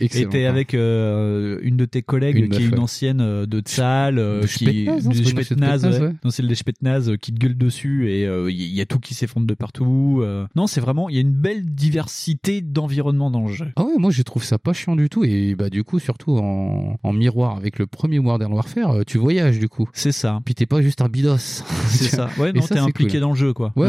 Et hein. avec euh, une de tes collègues Une qui est une ancienne euh, de Tsal, euh, De qui Spetsnaz, non, des c'est le Spetsnaz euh, qui te gueule dessus et euh, il y, y a tout qui s'effondre de partout. euh. Non, c'est vraiment, il y a une belle diversité d'environnement dans le jeu. Ah ouais, moi je trouve ça pas chiant du tout et bah du coup surtout en, en miroir avec le premier Modern Warfare, euh, tu voyages du coup. C'est ça. Puis t'es pas juste un bidos. C'est ça. Ouais, Et non, t'es impliqué cool. dans le jeu, quoi. Ouais,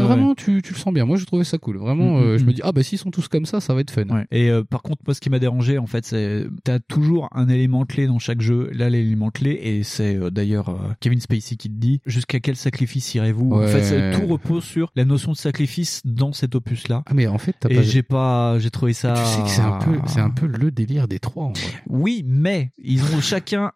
vraiment, Tu, tu le sens bien. Moi, je trouvais ça cool. Vraiment, Mm, euh, mm, je mm. me dis, ah bah s'ils sont tous comme ça, ça va être fun. Ouais. Et euh, par contre, moi, ce qui m'a dérangé, en fait, c'est t'as toujours un élément clé dans chaque jeu. Là, l'élément clé, et c'est euh, d'ailleurs euh, Kevin Spacey qui te dit jusqu'à quel sacrifice irez-vous? En fait, tout repose sur la notion de sacrifice dans cet opus-là. Ah mais en fait, t'as Et pas. j'ai pas, j'ai trouvé ça. Tu sais que c'est un peu, c'est un peu le délire des trois. En vrai. Oui, mais ils ont chacun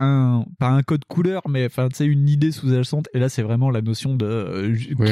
un, pas un code couleur, mais enfin, tu sais, une idée sous-jacente. Et là, c'est vraiment la notion de euh, ju- Ouais,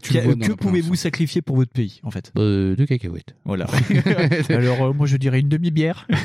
que, ouais, pouvez-vous sacrifier pour votre pays, en fait? Euh, deux cacahuètes. Voilà. Alors, euh, moi, je dirais une demi-bière.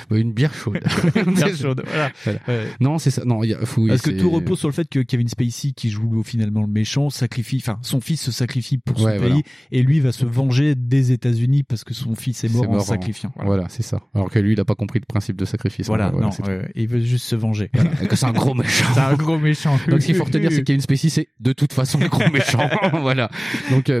Bah, une bière chaude. Une bière chaude, voilà. Voilà. Ouais. Non, c'est ça. Non, il y a, faut, Parce que tout repose sur le fait que Kevin Spacey, qui joue finalement le méchant, sacrifie, enfin, son fils se sacrifie pour son Ouais, pays voilà. et lui va se venger des États-Unis parce que son fils est mort, c'est en mort sacrifiant. Voilà, Voilà, c'est ça. Alors que lui, il a pas compris le principe de sacrifice. Voilà, Voilà, non, il veut juste se venger. Et que c'est un gros méchant. C'est un gros méchant. Donc, ce qu'il faut retenir, c'est que Kevin Spacey, c'est de toute façon un gros méchant. voilà. Donc, euh,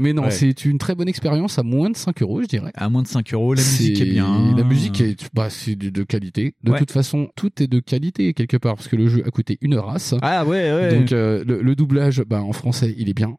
mais non, Ouais. c'est une très bonne expérience à moins de 5 euros, je dirais. À moins de 5 euros, la musique est bien. La musique est, bah, c'est de, de qualité. De Ouais. toute façon, tout est de qualité quelque part parce que le jeu a coûté une race. Ah ouais, ouais. Donc euh, le, le doublage, bah, en français, il est bien.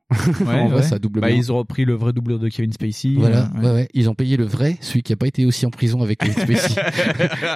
Ouais, en vrai, ouais. ça double Bah, bien. ils ont repris le vrai doubleur de Kevin Spacey. Voilà, euh, ouais. ouais, Ils ont payé le vrai, celui qui a pas été aussi en prison avec Kevin Spacey.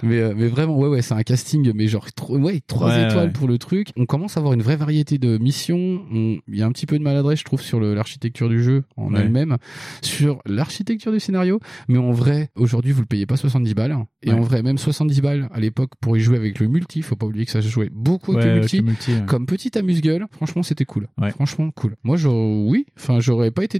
mais, euh, mais vraiment, ouais, ouais, c'est un casting, mais genre, tro- ouais, trois Ouais, étoiles ouais. pour le truc. On commence à avoir une vraie variété de missions. On- Il y a un petit peu de maladresse, je trouve, sur l'architecture du jeu en Ouais. elle-même, sur l'architecture du scénario. Mais en vrai, aujourd'hui, vous le payez pas 70 balles. Et en vrai, même 70 balles à l'époque pour y jouer avec le multi, faut pas oublier que ça se jouait beaucoup avec le avec multi. le multi, ouais. Comme petit amuse-gueule, franchement, c'était cool. Franchement, cool. Moi, j'aurais, oui, enfin, j'aurais pas été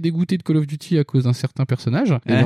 dégoûté de Call of Duty à cause d'un certain personnage. Mais-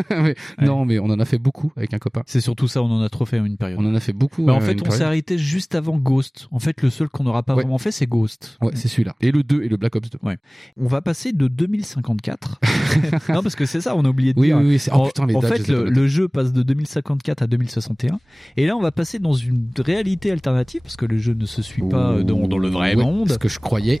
Ouais. Non, mais on en a fait beaucoup avec un copain. C'est surtout ça, on en a trop fait une période. On en a fait beaucoup. Bah, en euh, fait, on s'est arrêté juste avant Ghost. En fait, le seul qu'on n'aura pas Ouais. vraiment fait, c'est Ghost. Ouais, c'est celui-là. Et le 2 et le Black Ops 2. Ouais. On va passer de 2054. non, parce que c'est ça, on a oublié de Oui, dire. oui, oui, c'est- oh, en, putain, les en dates, je fait, le, jeu passe de 2054 à 2061. Et là, on va passer dans une réalité alternative, parce que le jeu ne se suit pas euh, dans, dans le vrai Ouais, monde. Ce que je croyais,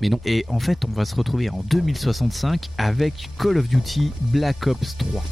mais non. Et en fait, on va se retrouver en 2065 avec Call of Duty Black Ops 3.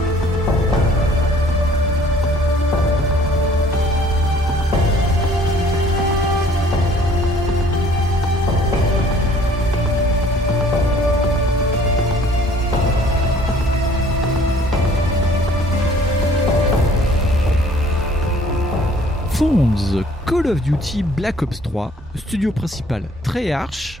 Black Ops 3, studio principal Treyarch,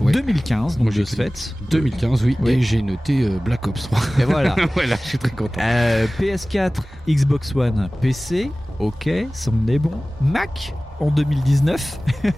ouais. 2015, donc de fait. 2015, oui. Oui. Et j'ai noté euh, Black Ops 3. Et voilà. voilà, je suis très content. Euh, PS4, Xbox One, PC, ok, ça on est bon. Mac en 2019.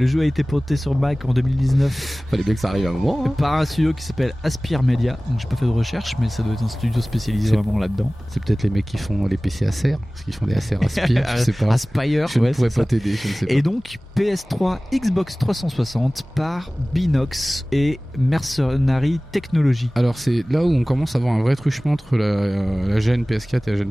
Le jeu a été porté sur Mac en 2019 Fallait bien que ça arrive à un moment. hein. par un studio qui s'appelle Aspire Media. Donc j'ai pas fait de recherche, mais ça doit être un studio spécialisé vraiment là-dedans. C'est peut-être les mecs qui font les PC Acer, parce qu'ils font des Acer Aspire, je sais pas. Aspire, je ouais, ne pourrais pas t'aider, je ne sais pas. Et donc PS3, Xbox 360 par Binox et Mercenary Technology. Alors c'est là où on commence à avoir un vrai truchement entre la, euh, la gêne PS4 et la gêne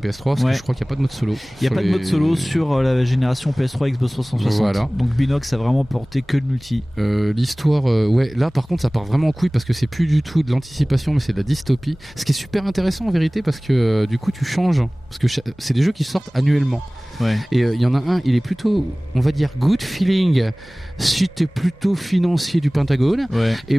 PS3, parce Ouais. que je crois qu'il n'y a pas de mode solo. Il n'y a pas de mode solo sur euh, la génération PS3 Xbox 360. Voilà. Donc Binox a vraiment porté que le multi. Euh, L'histoire, euh, ouais, là par contre ça part vraiment en couille parce que c'est plus du tout de l'anticipation mais c'est de la dystopie. Ce qui est super intéressant en vérité parce que euh, du coup tu changes, parce que c'est des jeux qui sortent annuellement. Ouais. Et il y en a un, il est plutôt, on va dire, good feeling si t'es plutôt financier du Pentagone, Ouais. et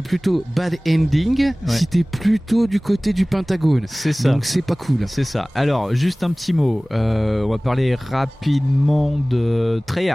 plutôt bad ending si t'es plutôt du côté du Pentagone. C'est ça. Donc c'est pas cool. C'est ça. Alors, juste un petit mot. On va parler rapidement de Treyarch.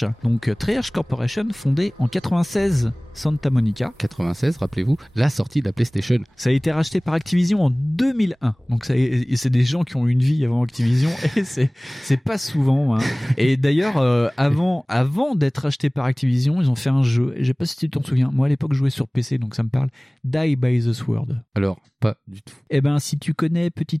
Donc, euh, Treyarch Corporation, fondée en 96, Santa Monica. 96, rappelez-vous, la sortie de la PlayStation. Ça a été racheté par Activision en 2001. Donc, c'est des gens qui ont eu une vie avant Activision et c'est pas souvent. hein. Et d'ailleurs, euh, avant avant d'être racheté par Activision, ils ont fait un jeu. Je sais pas si tu t'en souviens. Moi, à l'époque, je jouais sur PC, donc ça me parle. Die by the Sword. Alors, pas du tout. Eh ben, si tu connais, petit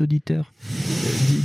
auditeur,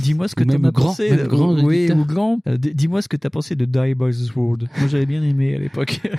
dis-moi ce que tu as grand, pensé. même grand oui, auditeur. ou grand. Euh, dis-moi ce que tu as pensé de Die by the Sword. Moi, j'avais bien aimé à l'époque.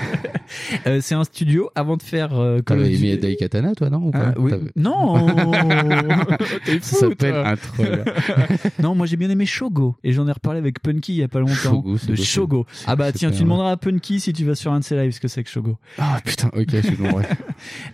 Euh, c'est un studio avant de faire. Euh, T'avais aimé Daikatana, toi, non ou pas? Ah, oui. Non T'es Ça fou, s'appelle un troll. non, moi j'ai bien aimé Shogo et j'en ai reparlé avec Punky il y a pas longtemps. Shogo, de. Shogo. Ah bah tiens, tu vrai. demanderas à Punky si tu vas sur un de ses lives ce que c'est que Shogo. Ah putain, ok, je suis bon, ouais.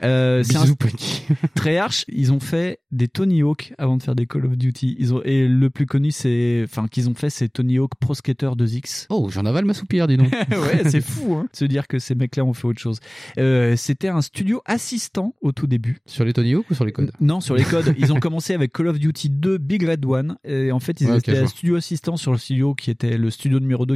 Euh, Bisous, un- Punky. Treyarch, ils ont fait des Tony Hawk avant de faire des Call of Duty. Ils ont et le plus connu c'est enfin qu'ils ont fait c'est Tony Hawk Pro Skater 2X. Oh, j'en avale ma soupière, dis donc. ouais, c'est fou hein, de se dire que ces mecs-là ont fait autre chose. Euh, c'était un studio assistant au tout début. Sur les Tony Hawk ou sur les codes Non, sur les codes. ils ont commencé avec Call of Duty 2 Big Red One. Et en fait, ils Ouais, étaient vois. studio assistant sur le studio qui était le studio numéro 2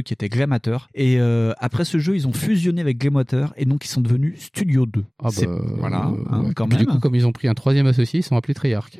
qui était Glamater. Et euh, après ce jeu, ils ont fusionné avec Glamater et donc ils sont devenus Studio 2. Ah bah, voilà, euh, hein, quand même. Du coup, comme ils ont pris un troisième associé, ils sont appelés Treyarch.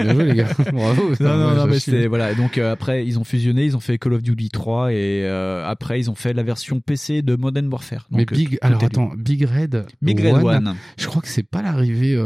Bien joué, les gars. Bravo. non, non, non, mais c'est voilà. Donc euh, après, ils ont fusionné, ils ont fait Call of Duty 3 et euh, après ils ont fait la version PC de Modern Warfare. Donc, Mais euh, Big, tout alors attends, Big Red, Big Red One. je crois que c'est pas l'arrivée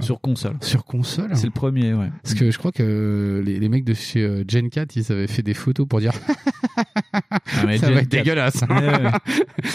sur console. sur console. C'est le premier, ouais. Parce que je crois que les, les mecs de chez Gen 4, ils avaient fait des photos pour dire Ah, mais ça Gen va être 4. dégueulasse. Ouais, ouais.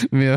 mais,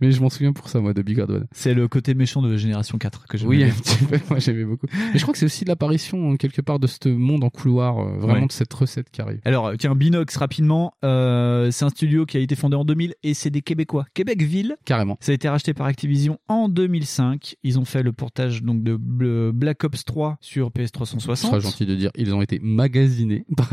mais je m'en souviens pour ça, moi, de Big Red One. C'est le côté méchant de Génération 4 que j'aime Oui, un petit peu. Moi, j'aimais beaucoup. Mais je crois que c'est aussi l'apparition, euh, quelque part, de ce monde en couloir, vraiment De cette recette qui arrive. Alors, euh, tiens, Binox, rapidement, euh, c'est un studio qui a été fondé en 2000 et c'est des Québécois. Québecville. Carrément. Ça a été racheté par Activision en 2005. Ils ont fait le portage donc de Bl- Black Ops 3 sur Ce PS360. sera gentil de dire, ils ont été magasinés par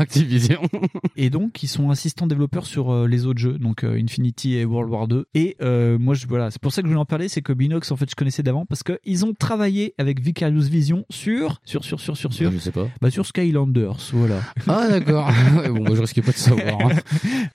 Activision. Et donc, ils sont assistants développeurs sur euh, les autres jeux, donc euh, Infinity et World War 2. Et euh, moi, je, voilà, c'est pour ça que je voulais en parler, c'est que Binox, en fait, je connaissais d'avant parce qu'ils ont travaillé avec Vicarious Vision sur, sur, sur, sur, sur, sur, je sais pas. bah, sur Skylanders, voilà. Ah, d'accord. Bon, moi, je risquais pas de savoir. hein.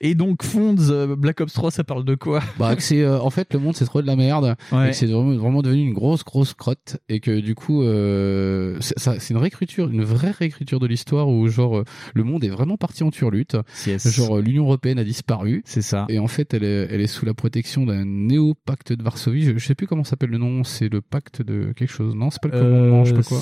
Et donc, Fonds, euh, Black Ops 3, ça parle de quoi? Bah, que c'est, euh, en fait, le monde, c'est trop de la merde. Ouais. Et que c'est vraiment, vraiment devenu une grosse, grosse crotte. Et que, du coup, euh, c'est ça- c'est une réécriture, une vraie réécriture de l'histoire où, genre, euh, le monde est vraiment parti en turlute. Yes. Genre, euh, l'Union Européenne a disparu. C'est ça. Et en fait, elle est, elle est sous la protection d'un néo-pacte de Varsovie. Je, je sais plus comment s'appelle le nom. C'est le pacte de quelque chose. Non, c'est pas le commandement, je sais pas quoi.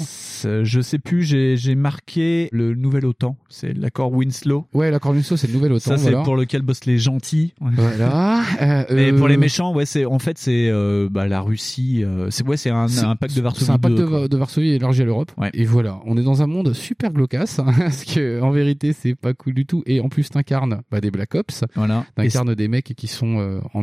C'est- je sais plus, j'ai j'ai marqué le nouvel OTAN, c'est l'accord Winslow. Ouais, l'accord Lusso, c'est le nouvel OTAN. Ça, c'est voilà. pour lequel bossent les gentils. Voilà. Euh, Mais euh, pour les méchants, ouais, c'est en fait c'est euh, bah, la Russie. euh, c'est ouais, c'est un, un pacte de Varsovie. C'est un pacte 2, de, Varsovie élargi à l'Europe. Ouais. Et voilà, on est dans un monde super glaucasse, hein, parce que en vérité, c'est pas cool du tout. Et en plus, t'incarnes bah, des Black Ops, Voilà. T'incarnes des mecs qui sont euh, en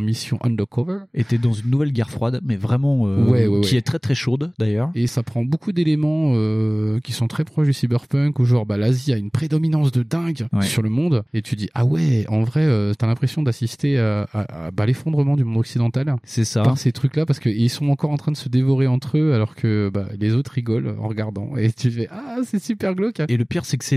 mission undercover. Et t'es dans une nouvelle guerre froide, mais vraiment euh, Ouais, ouais, qui est très très chaude d'ailleurs. Et ça prend beaucoup d'éléments euh, qui sont très proches du cyberpunk, où genre bah, l'Asie a une prédominance de dingue Ouais. sur le monde. Et tu dis, ah ouais, en vrai, euh, t'as l'impression d'assister à, à- à, bah, l'effondrement du monde occidental. C'est ça. par ces trucs-là parce qu'ils sont encore en train de se dévorer entre eux alors que bah, les autres rigolent en regardant et tu fais ah c'est super glauque Et le pire, c'est que c'est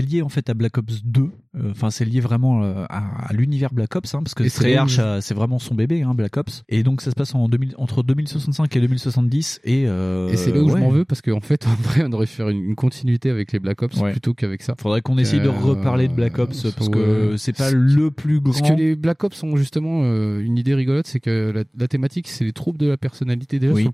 lié en fait à Black Ops 2, Euh, Enfin, c'est lié vraiment euh, à, à l'univers Black Ops, hein, parce que Treyarch, là euh, c'est vraiment son bébé, hein, Black Ops. Et donc, ça se passe en 2000, entre 2065 et 2070. Et, euh, Et c'est là où je m'en veux parce qu'en fait, en vrai, on aurait fait une, une continuité avec les Black Ops Ouais. plutôt qu'avec ça. Faudrait qu'on essaye de reparler de Black Ops parce que c'est pas le plus grand. Parce que les Black Ops ont justement euh, une idée rigolote, c'est que la, la thématique, c'est les troubles de la personnalité. Déjà Oui. sur le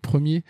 premier,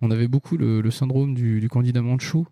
on avait beaucoup le, le syndrome du, du candidat manchou.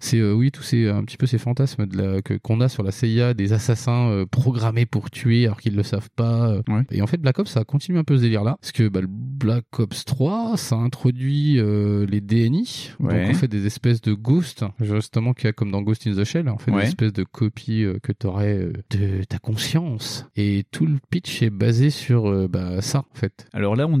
C'est euh, oui, tous ces un petit peu ces fantasmes de la- que qu'on a sur la CIA, des assassins euh, programmés pour tuer alors qu'ils le savent pas. euh. Et en fait, Black Ops, ça a continué un peu ce délire-là, parce que bah, le Black Ops 3, ça introduit euh, les DNI, Ouais. donc en fait des espèces de ghosts, justement qu'il y a comme dans Ghost in the Shell, en fait Ouais. des espèces de copies euh, que tu aurais de ta conscience. Et tout le pitch est basé sur bah, ça, en fait. Alors là, on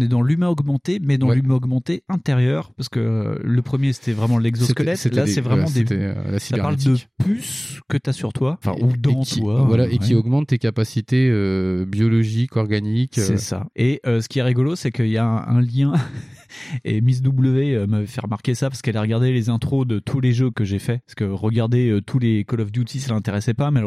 est dans l'humain augmenté, mais dans Ouais. l'humain augmenté intérieur, parce que euh, le premier c'était vraiment l'exosquelette. Là, c'est vraiment ouais, des. Euh, la ça parle de puces que tu as sur toi, enfin ou dans qui, toi. Voilà, et qui augmente tes capacités euh, biologiques, organiques. euh. C'est ça. Et euh, ce qui est rigolo, c'est qu'il y a un, un lien. Et Miss W euh, m'avait fait remarquer ça parce qu'elle a regardé les intros de tous les jeux que j'ai fait. Parce que regarder euh, tous les Call of Duty, ça l'intéressait pas, mais elle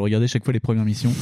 regardait chaque fois les premières missions.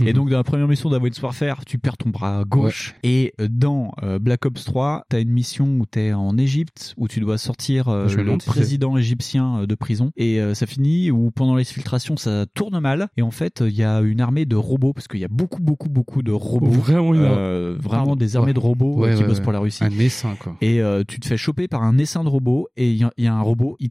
et donc, dans la première mission d'Advanced Warfare, tu perds ton bras gauche. Et euh, dans euh, Black Ops 3, t'as une mission où t'es en Égypte, où tu dois sortir euh, le président égyptien euh, de prison. Et euh, ça finit où pendant l'exfiltration, ça tourne mal. Et en fait, il y a une armée de robots, parce qu'il y a beaucoup, beaucoup, beaucoup de robots. Vraiment, il y a- Euh, vraiment des armées Ouais. de robots Ouais, qui ouais, bossent ouais. pour la Russie. Un essaim, quoi. Et euh, tu te fais choper par un essaim de robot et il y, y a un robot, il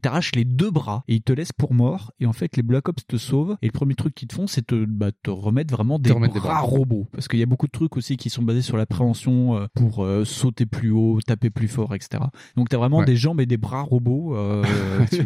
t'arrache les deux bras et il te laisse pour mort. Et en fait, les Black Ops te sauvent. Et le premier truc qu'ils te font, c'est te, bah, te remettre vraiment des, remettre des bras, bras. robots. Parce qu'il y a beaucoup de trucs aussi qui sont basés sur la préhension euh, pour euh, sauter plus haut, taper plus fort, etc. Donc t'as vraiment Ouais. des jambes et des bras robots. euh, Tu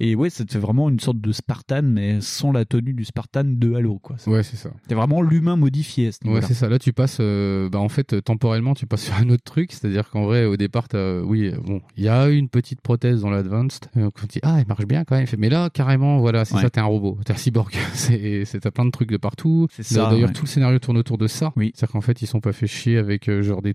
et ouais, ça te fait vraiment une sorte de Spartan, mais sans la tenue du Spartan de Halo. Quoi. Ouais, c'est ça. T'es vraiment l'humain modifié à ce Ouais, c'est ça. Là, tu passes, euh, bah, en fait, temporellement, tu passes sur un autre truc. C'est-à-dire qu'en vrai, au départ, oui, bon, il y a une petite prothèse dans l'Advanced. Quand tu dis, ah, elle marche bien quand même. Mais là, carrément, voilà, c'est Ouais. ça, t'es un robot. T'es un cyborg. T'as plein de trucs de partout. C'est ça, D'ailleurs, ouais. tout le scénario tourne autour de ça. Oui. C'est-à-dire qu'en fait, ils sont pas fait chier avec, euh, genre, des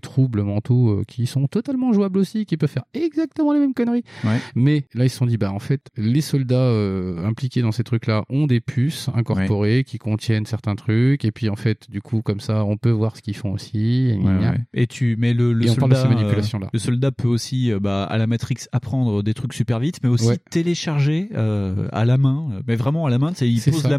troubles mentaux euh, qui sont totalement jouables aussi, qui peuvent faire exactement les mêmes conneries. Ouais. Mais là, ils se sont dit, bah, en fait, les soldats euh, impliqués dans ces trucs-là ont des puces incorporées qui contiennent certains trucs. Et puis, en fait, du coup, comme ça, on peut voir ce qu'ils font aussi. Et, Ouais, gna. ouais. Et tu mets le, le Et on parle de soldat. ces manipulations-là. euh, le soldat peut aussi, euh, bah, à la Matrix, apprendre des trucs super vite, mais aussi Ouais. télécharger euh, à la main. Mais vraiment à la main, il pose ça. la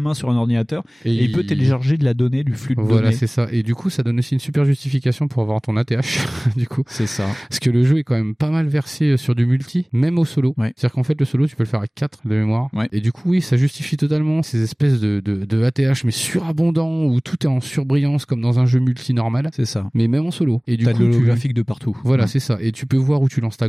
main sur un ordinateur et, Et il peut télécharger de la donnée, du flux de Voilà, données. c'est ça. Et du coup, ça donne aussi une super justification pour avoir ton ATH, du coup. C'est ça. Parce que le jeu est quand même pas mal versé sur du multi, même au solo. C'est-à-dire qu'en fait, le solo, tu peux le faire avec 4 de mémoire. Et du coup, oui, ça justifie totalement ces espèces de, de, de ATH, mais surabondants, où tout est en surbrillance, comme dans un jeu multi normal. C'est ça. Mais même en solo. Et du T'as coup, de tu- l'holographique de partout. Voilà, Ouais. c'est ça. Et tu peux voir où tu lances ta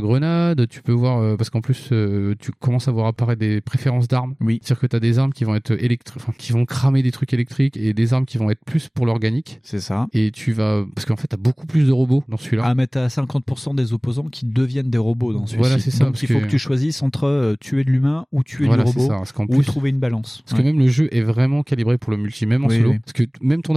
grenade, tu peux voir, euh, parce qu'en plus, euh, tu commences à voir apparaître des préférences d'armes. Oui. C'est-à-dire que tu as des armes qui vont être électriques, enfin, qui vont cramer des trucs électriques et des armes qui vont être plus pour l'organique. C'est ça. Et tu vas, parce qu'en fait, tu as beaucoup plus de robots dans celui-là. Ah, mais t'as 50% des opposants qui deviennent des robots dans celui-ci. Voilà, c'est ça, Donc parce il faut que- que tu choisisses entre euh, tuer de l'humain ou tuer Voilà, du c'est robot ça, parce qu'en ou plus- trouver une balance. Parce que même le jeu est vraiment calibré pour le multi, même en Oui, solo. oui. Parce que même ton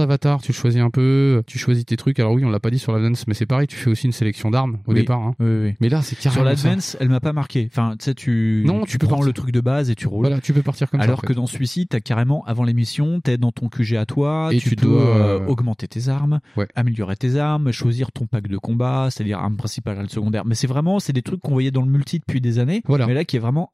avatar, tu le choisis un peu, tu choisis tes trucs. Alors oui, on l'a pas dit sur l'Advance, mais c'est pareil, tu fais aussi une sélection d'armes au Oui. départ. hein. Oui, oui. Mais là, c'est Sur carrément ça. l'Advance, elle m'a pas marqué. Enfin, tu sais, tu, Non, tu, tu peux prends partir. le truc de base et tu roules. Voilà, tu peux partir comme ça, Alors que dans celui-ci, t'as carrément, avant l'émission, t'es dans ton QG à toi, Et tu, tu peux dois, euh, euh, augmenter tes armes, Ouais. améliorer tes armes, choisir ton pack de combat, c'est-à-dire arme principale, arme secondaire. Mais c'est vraiment, c'est des trucs qu'on voyait dans le multi depuis des années, Voilà. mais là qui est vraiment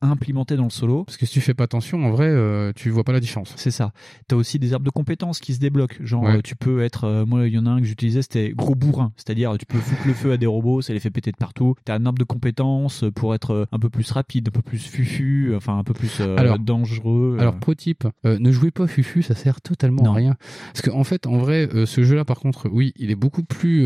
implémenté dans le solo. Parce que si tu fais pas attention, en vrai, euh, tu vois pas la différence. C'est ça. T'as aussi des arbres de compétences qui se débloquent. Genre, Ouais. euh, tu peux être, moi, il y en a un que j'utilisais, c'était gros bourrin. C'est-à-dire, tu peux foutre le feu à des robots, ça les fait péter de partout. T'as un arbre de compétences pour être un peu plus rapide, un peu plus fufu, enfin, un peu plus euh, Alors- dangereux. Alors pro type, euh, ne jouez pas Fufu, ça sert totalement Non. à rien. Parce qu'en en fait, en vrai, euh, ce jeu-là, par contre, oui, il est beaucoup plus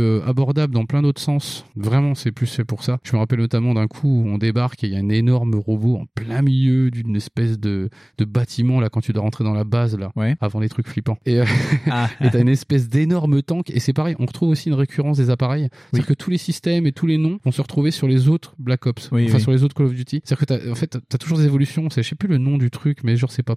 euh, abordable dans plein d'autres sens. Vraiment, c'est plus fait pour ça. Je me rappelle notamment d'un coup où on débarque et il y a un énorme robot en plein milieu d'une espèce de, de bâtiment là quand tu dois rentrer dans la base là, avant les trucs flippants. Et euh, Ah. t'as une espèce d'énorme tank et c'est pareil. On retrouve aussi une récurrence des appareils. C'est-à-dire que tous les systèmes et tous les noms vont se retrouver sur les autres Black Ops, Oui, enfin oui. sur les autres Call of Duty. C'est-à-dire que t'as, en fait, t'as- toujours des évolutions. Je sais plus le nom du truc, mais genre c'est pas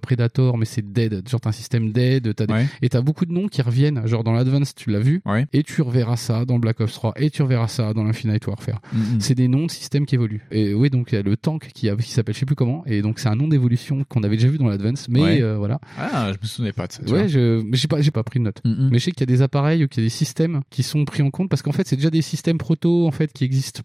Predator, mais c'est Dead. Genre t'as un système Dead, t'as des, Ouais. et t'as beaucoup de noms qui reviennent. Genre dans l'Advance, tu l'as vu. Et tu reverras ça dans Black Ops 3. Et tu reverras ça dans l'Infinite Warfare. Mhm. C'est des noms de systèmes qui évoluent. Et oui, donc il y a le tank qui, qui s'appelle je sais plus comment. Et donc c'est un nom d'évolution qu'on avait déjà vu dans l'Advance. Mais Ouais. euh, voilà. Ah, je me souvenais pas de ça. Ouais, je, mais j'ai pas, pas pris de note. Mhm. Mais je sais qu'il y a des appareils, qu'il y a des systèmes qui sont pris en compte parce qu'en fait, c'est déjà des systèmes proto, en fait, qui existent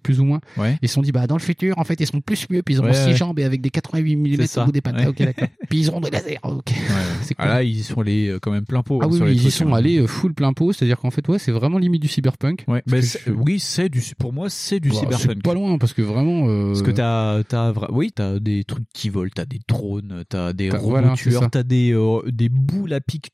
plus ou moins. Ouais. Ils se sont dit, bah, dans le futur, en fait, ils sont plus mieux, puis ils ont Ouais, 6 ouais. jambes et avec des 88 mm au bout des pattes. Ouais. Ok, d'accord. puis ils auront des lasers. Ok. C'est Ah cool. là, ils sont allés euh, quand même plein pot. Ah hein, oui, sur oui, les ils y sont hein. allés euh, full plein pot, c'est-à-dire qu'en fait, ouais, c'est vraiment limite du cyberpunk. Ouais, bah, je- oui, c'est du, pour moi, c'est du Bah, cyberpunk. pas loin parce que vraiment. euh, Parce que t'as, t'as, vra- oui, t'as des trucs qui volent, t'as des drones, t'as des T'as- robots voilà, tueurs, t'as des, euh, des boules à pique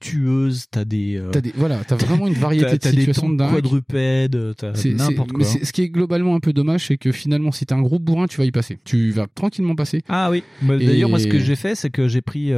tueuses, t'as des, euh, T'as des, voilà, t'as vraiment une variété t'as- de t'as des situations tanks de dingue. quadrupèdes, t'as n'importe mais quoi. c'est- ce qui est globalement un peu dommage, c'est que finalement, si t'es un gros bourrin, tu vas y passer. Tu vas tranquillement passer. Ah oui. D'ailleurs, moi, ce que j'ai fait, c'est que j'ai pris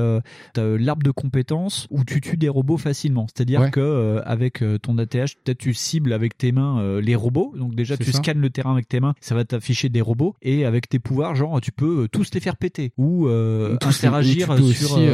t'as, l'arbre de compétences où tu tues des robots facilement. C'est-à-dire Ouais. que euh, avec euh, ton ATH, peut-être tu cibles avec tes mains euh, les robots. Donc déjà, tu ça. scannes le terrain avec tes mains, ça va t'afficher des robots. Et avec tes pouvoirs, genre, tu peux tous les faire péter ou euh, les- interagir sur. il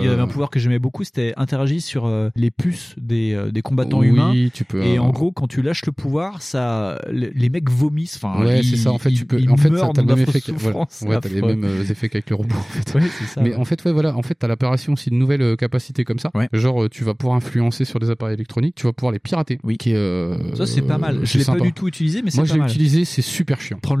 y avait un pouvoir que j'aimais beaucoup, c'était interagir sur les puces des, des combattants Oui, humains. tu peux, Et en gros, quand tu lâches le pouvoir, ça, les mecs vomissent. Enfin, ouais, c'est ça. En fait, ils- tu peux. En fait, ça t'as le même effet. que- Voilà. souffrances. Ouais, t'as les mêmes effets qu'avec le robot. En fait. Ouais, c'est ça, Mais en fait, ouais, voilà. En fait, t'as l'apparition aussi de nouvelles capacités comme ça. Genre, tu vas pouvoir influencer sur des appareils électroniques. Tu vas pouvoir les pirater. Oui. Qui est. euh, Ça, c'est pas mal. Je c'est l'ai pas du tout utilisé, mais c'est Moi, pas je l'ai mal. utilisé. C'est super chiant. Prendre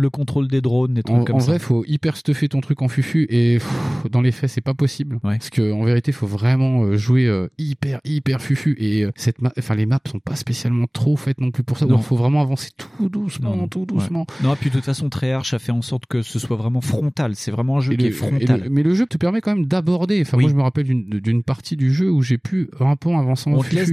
le contrôle des drones, des trucs En, comme en ça. vrai, faut hyper stuffer ton truc en fufu et pff, dans les faits, c'est pas possible. Parce que en vérité, faut vraiment euh, jouer euh, hyper hyper fufu et euh, cette enfin les maps sont pas spécialement trop faites non plus pour ça. Non. Il faut vraiment avancer tout doucement, tout doucement. Ouais. Non, puis de toute façon, Treyarch a fait en sorte que ce soit vraiment frontal. C'est vraiment un jeu Et qui le- est frontal. et le- mais le jeu te permet quand même d'aborder. Enfin, Oui. moi, je me rappelle d'une d'une partie du jeu où j'ai pu un peu On te laisse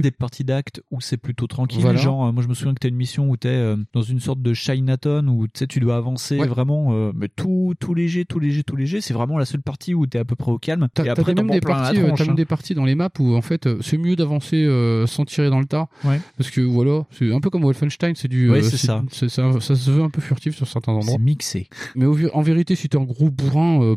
des parties d'actes où c'est plutôt tranquille. Voilà. Genre, euh, moi je me souviens que t'as une mission où t'es euh, dans une sorte de Chinatown où tu sais, tu dois avancer Ouais. vraiment, euh, mais tout, tout léger, tout léger, tout léger. C'est vraiment la seule partie où t'es à peu près au calme. T'as Et t'as après, même des parties, tronche, même hein. des parties dans les maps où en fait c'est mieux d'avancer euh, sans tirer dans le tas. Ouais. Parce que voilà, c'est un peu comme Wolfenstein, c'est du. Ouais, euh, c'est ça. c'est- ça. Ça se veut un peu furtif sur certains endroits. C'est mixé. Mais au, en vérité, si t'es un gros bourrin, euh,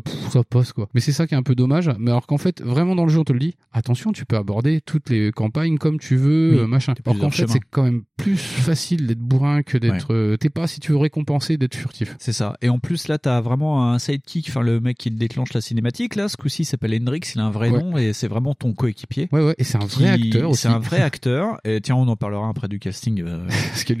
pff, ça passe quoi. Mais c'est ça qui est un peu dommage. Mais alors qu'en fait, vraiment dans le jeu, on te le dit, attention, tu peux aborder toutes les campagnes comme tu veux, Oui, euh, machin. Alors qu'en fait, c'est quand même plus facile d'être bourrin que d'être. euh, T'es pas si tu veux récompenser d'être furtif. C'est ça. Et en plus, là, t'as vraiment un sidekick, enfin, le mec qui déclenche la cinématique, là, ce coup-ci, il s'appelle Hendrix, il a un vrai Ouais. nom et c'est vraiment ton coéquipier. Ouais, ouais, et c'est un vrai acteur aussi. C'est un vrai acteur. Et tiens, on en parlera après du casting. euh, Parce que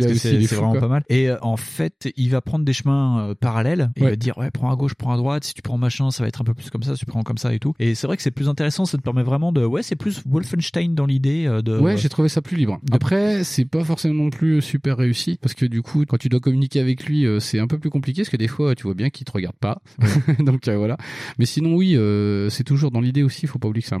c'est vraiment quoi. pas mal. Et euh, en fait, il va prendre des chemins euh, parallèles. Et Il Ouais. va dire, ouais, prends à gauche, prends à droite. Si tu prends machin, ça va être un peu plus comme ça. Si tu prends comme ça et tout. Et c'est vrai que c'est plus intéressant. Ça te permet vraiment de, ouais, c'est plus Wolfenstein dans l'idée euh, de. Ouais, j'ai trouvé ça plus libre. Après, c'est pas forcément non plus super réussi parce que du coup, quand tu dois communiquer avec lui, euh, c'est un peu plus compliqué parce que des fois, tu vois bien qu'il te regarde pas. Donc euh, voilà. Mais sinon, oui, euh, c'est toujours dans l'idée aussi. Faut pas oublier que c'est un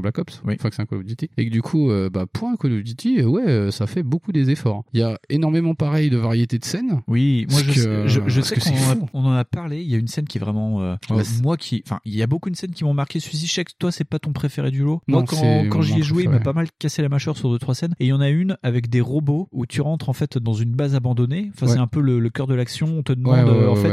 Black Ops, enfin que c'est un Call of Duty, et que du coup, euh, bah pour un Call of Duty, euh, ouais, euh, ça fait beaucoup des efforts. Il y a énormément pareil de variété de scènes. Oui, moi je, que- je, sais qu'on on en a parlé. Il y a une scène qui est vraiment euh, euh, moi qui, enfin, il y a beaucoup de scènes qui m'ont marqué. Celui-ci, je sais que toi c'est pas ton préféré du lot. Non, moi quand, quand j'y ai joué, il m'a pas mal cassé la mâchoire sur deux trois scènes. Et il y en a une avec des robots où tu rentres en fait dans une base abandonnée. Enfin, Ouais. c'est un peu le, le cœur de l'action. On te demande, Ouais, ouais, euh, en fait,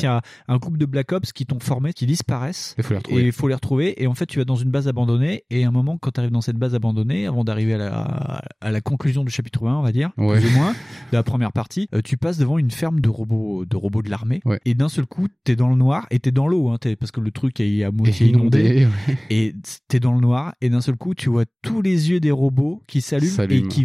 il y a un groupe de Black Ops qui t'ont formé, qui disparaissent. Il faut les retrouver. Et il faut les retrouver. Et en fait, tu vas dans une base abandonnée. Et à un moment, quand tu arrives dans cette base abandonnée, avant d'arriver à la, à la conclusion du chapitre 1, on va dire, Ouais. plus ou moins, de la première partie, euh, tu passes devant une ferme de robots, de robots de l'armée. Et d'un seul coup, t'es dans le noir et t'es dans l'eau, hein, parce que le truc est à moitié inondé, inondé. Et t'es dans le noir. Et d'un seul coup, tu vois tous les yeux des robots qui s'allument et qui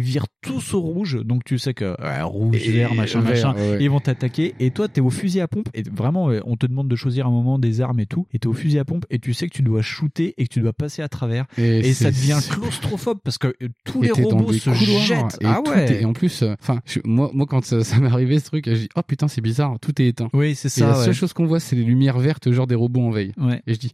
virent tous au rouge. Donc tu sais que ouais, rouge, Et vert, machin, vert, machin, ouais, ils vont t'attaquer. Et toi, t'es au fusil à pompe. Et vraiment, euh, on te demande de choisir un moment des armes et tout. Et t'es au fusil à pompe et tu sais que tu dois shooter et que tu dois passer à travers. Et Et, ça devient claustrophobe parce que euh, tous Et les robots se couloirs, jettent. Et ah ouais. est- et en plus, euh, enfin, moi, moi, quand ça, ça m'est arrivé ce truc, je dis, oh putain, c'est bizarre, tout est éteint. Oui, c'est Et ça, la ouais. seule chose qu'on voit, c'est les lumières vertes, genre des robots en veille. Ouais. Et je dis,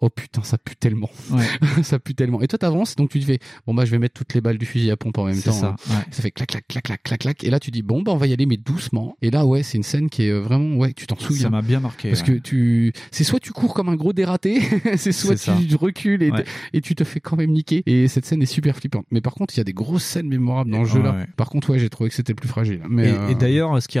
oh putain, ça pue tellement. Ouais. ça pue tellement. Et toi, t'avances, donc tu te fais, bon bah, je vais mettre toutes les balles du fusil à pompe en même temps. ça, hein. ouais. Ça fait clac, clac, clac, clac, clac, clac. Et là, tu dis, bon bah, on va y aller, mais doucement. Et là, ouais, c'est une scène qui est euh, vraiment, ouais, tu t'en souviens. Ça m'a bien marqué. Parce ouais. que tu, c'est soit tu cours comme un gros dératé, c'est soit C'est ça. tu recules et, Ouais. et tu te fais quand même niquer. Et cette scène est super flippante. Mais par contre, il y a des grosses scènes mémorables dans le jeu là. Par contre, ouais, j'ai trouvé que c'était plus fragile. Mais et, euh, et d'ailleurs, ce qui est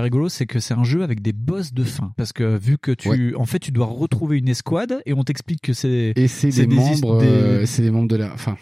rigolo, c'est que c'est un jeu avec des boss de fin. Parce que vu que tu, en fait, tu dois retrouver une escouade et on t'explique que c'est et c'est des, membres, des- euh, c'est des membres de la, enfin.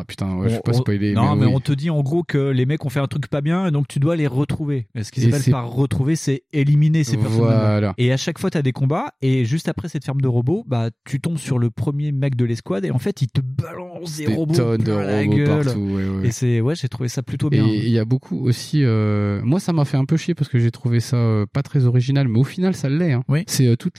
Ah putain, ouais, je vais On- pas on- spoiler. Non, mais, oui. on te dit en gros que les mecs ont fait un truc pas bien, et donc tu dois les retrouver. Et Ce qu'ils appellent par retrouver, c'est éliminer ces personnes. Voilà. Et à chaque fois, tu as des combats, et juste après cette ferme de robots, bah, tu tombes sur le premier mec de l'escouade, et en fait, il te balance des, Des robots tonnes de la robots gueule. partout, ouais, ouais. Et c'est, ouais, j'ai trouvé ça plutôt bien. Et il y a beaucoup aussi. euh, Moi, ça m'a fait un peu chier parce que j'ai trouvé ça euh, pas très original, mais au final, ça l'est. hein. C'est euh, toutes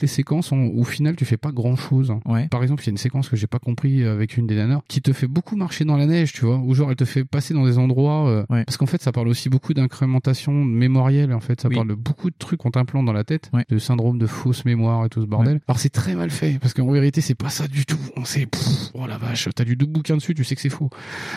les séquences où, au final, tu fais pas grand chose. Par exemple, il y a une séquence que j'ai pas compris avec une des nanas qui te fait beaucoup marcher dans la neige, tu vois, où genre elle te fait passer dans des endroits. euh, Parce qu'en fait, ça parle aussi beaucoup d'incrémentation mémorielle. En fait, ça parle de beaucoup de trucs qu'on t'implante dans la tête, de syndrome de fausse mémoire et tout ce bordel. Alors c'est très mal fait parce qu'en vérité, c'est pas ça du tout. On sait, pff, oh la vache, t'as lu deux bouquins dessus, tu sais que c'est faux.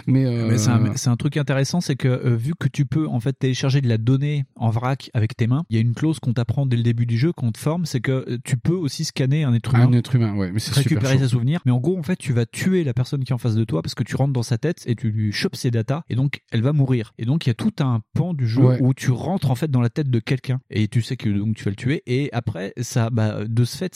Mais, euh, Mais c'est un, c'est un truc intéressant, c'est que euh, vu que tu peux en fait télécharger de la donnée en vrac avec tes mains, il y a une clause qu'on t'apprend dès le début du jeu, qu'on te forme, c'est que tu peux aussi scanner un être humain. Un être humain, ouais, mais c'est super récupérer ses souvenirs. Mais en gros, en fait, tu vas tuer la personne qui est en face de toi parce que tu rentres dans sa tête et tu lui chopes ses datas et donc elle va mourir. Et donc il y a tout un pan du jeu Ouais. où tu rentres en fait dans la tête de quelqu'un et tu sais que donc tu vas le tuer et après ça, bah, de ce fait,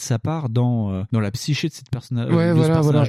ça part dans euh, dans la psyché de cette personne. Ouais, voilà, voilà.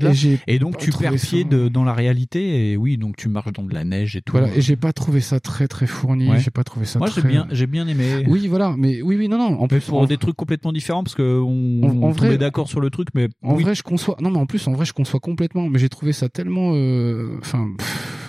Et donc tu perds pied de- dans la réalité et oui, donc tu marches dans de la neige et tout. Voilà, et j'ai pas trouvé ça très très fourni, Ouais. j'ai pas trouvé ça Moi, très... j'ai bien, j'ai bien aimé. Oui, voilà, mais oui, oui, non, non, en plus... pour en- des trucs complètement différents parce que on, En- on vrai- d'accord sur le truc, mais En oui. vrai, je conçois. Non, mais en plus, en vrai, je conçois complètement. Mais j'ai trouvé ça tellement. euh, Enfin.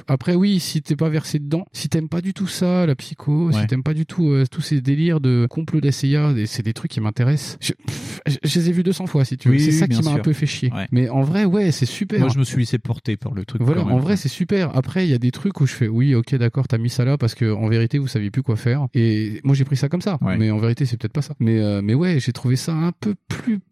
Après, oui, si t'es pas versé dedans, si t'aimes pas du tout ça, la psycho, Ouais. si t'aimes pas du tout euh, tous ces délires de complot d'SIA, c'est des trucs qui m'intéressent. Je, pff, je- je les ai vus 200 fois, si tu veux. Oui, c'est oui, ça qui m'a un peu fait chier. Ouais. Mais en vrai, ouais, c'est super. Moi, je me suis laissé porter par le truc. Voilà, en vrai, c'est super. Après, il y a des trucs où je fais, oui, ok, d'accord, t'as mis ça là parce que en vérité, vous saviez plus quoi faire. Et moi, j'ai pris ça comme ça. Ouais. Mais en vérité, c'est peut-être pas ça. Mais, euh, mais ouais, j'ai trouvé ça un peu plus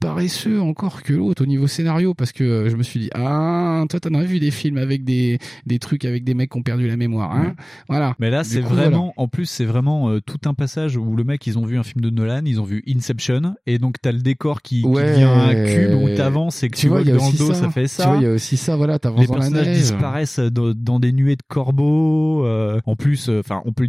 paresseux encore que l'autre au niveau scénario parce que euh, je me suis dit, ah, toi, t'en as vu des films avec des, des trucs avec des mecs qui ont perdu la mémoire, hein. Voilà. Mais là, c'est vraiment, en plus, c'est vraiment euh, tout un passage où le mec, ils ont vu un film de Nolan, ils ont vu Inception, et donc t'as le décor qui, qui Ouais. devient un cube où t'avances et que tu, vois il que y a dans le dos, ça. ça. fait ça. Tu vois, il y a aussi ça, voilà, t'avances Les dans la personnages neige. disparaissent dans, dans des nuées de corbeaux. euh, en plus, euh, enfin, on peut le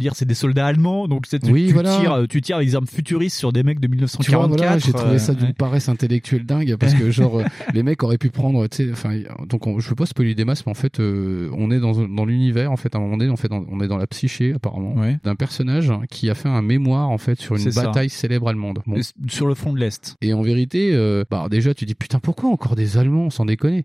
dire, c'est des soldats allemands, donc tu, sais, tu, Oui, tu voilà. tires, tu tires avec des armes futuristes sur des mecs de Tu vois, 1944. voilà, j'ai trouvé ça d'une ouais. paresse intellectuelle dingue parce que genre les mecs auraient pu prendre, tu sais, enfin, donc on, je veux pas spoiler des masses, mais en fait, euh, on est dans, dans l'univers, en fait, à un moment donné, en fait, on est dans la psyché apparemment d'un personnage qui a fait un mémoire en fait sur une ça. bataille célèbre allemande. Bon. Sur le front de l'Est. Et en vérité, euh, bah déjà tu dis putain pourquoi encore des Allemands sans déconner?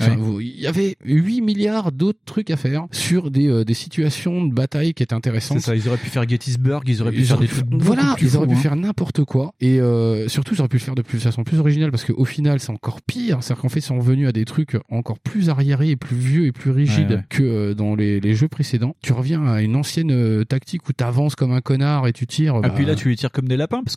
Enfin, Ouais. Il y avait 8 milliards d'autres trucs à faire sur des, euh, des situations de bataille qui étaient intéressantes. Ça, ils auraient pu faire Gettysburg, ils auraient pu Ils faire auraient des trucs. Voilà, ils auraient pu hein. faire n'importe quoi. Et euh, surtout, ils auraient pu le faire de plus, façon plus originale parce qu'au final, c'est encore pire. C'est-à-dire qu'en fait, ils sont revenus à des trucs encore plus arriérés et plus vieux et plus rigides Ouais, ouais. que euh, dans les, les jeux précédents. Tu reviens à une ancienne euh, tactique où t'avances comme un connard et tu tires. Et bah, puis là, tu les tires comme des lapins parce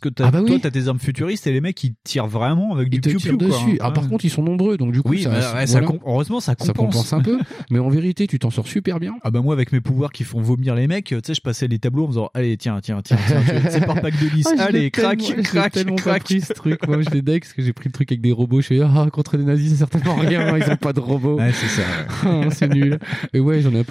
que t'as, Ah bah toi, oui. t'as tes armes futuristes et les mecs ils tirent vraiment avec du piou dessus. hein. Ah, par contre, ils sont nombreux, donc du coup, Oui, ça, bah, ça voilà. heureusement ça compense. Ça compense un peu, mais en vérité, tu t'en sors super bien. Ah bah moi avec mes pouvoirs qui font vomir les mecs, tu sais, je passais les tableaux en faisant allez tiens tiens tiens, tiens tu- c'est par pack de 10, Ah, allez crac crac crac. pris ce truc. Moi, je l'ai deck parce que j'ai pris le truc avec des robots. Je fais ah contre les nazis, c'est certainement rien. Ils ont pas de robots. Ouais, c'est ça. Ah, c'est nul. Et ouais, j'en ai un peu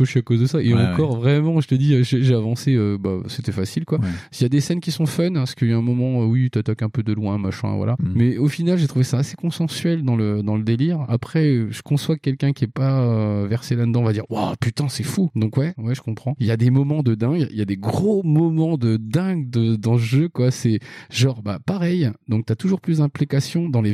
chié à cause de ça. Et Ouais, encore, vraiment, je te dis, j'ai avancé. euh, bah, c'était facile, quoi. S'il y a des scènes qui sont fun, parce qu'il y a un moment, euh, oui, t'attaques un peu de loin, machin, voilà. Mm. Mais au final, j'ai trouvé ça assez consensuel dans le dans le délire. Après, je conçois que quelqu'un qui est pas euh, versé là-dedans va dire, waouh, putain, c'est fou. Donc ouais, ouais, je comprends. Il y a des moments de dingue. Il y a des gros moments de dingue de, dans le jeu, quoi. C'est genre, bah, pareil. Donc t'as toujours plus d'implication dans les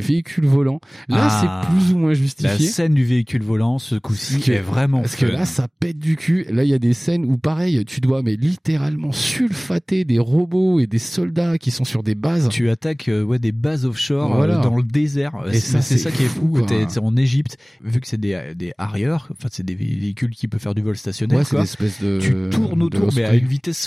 véhicules volants. Là, Ah. c'est plus ou moins La justifié. scène du véhicule volant ce coup-ci est vraiment Parce que là, ça pète du cul. Là, il y a des scènes où, pareil, tu dois mais littéralement sulfater des robots et des soldats qui sont sur des bases. tu attaques euh, ouais, des bases offshore euh, dans le désert. Et Et ça, ça, c'est c'est ça qui est fou, t'es en Égypte, vu que c'est des, des Harrier, enfin c'est des véhicules qui peuvent faire du vol stationnaire. Ouais, c'est quoi. des espèces de- tu tournes autour, mais à une vitesse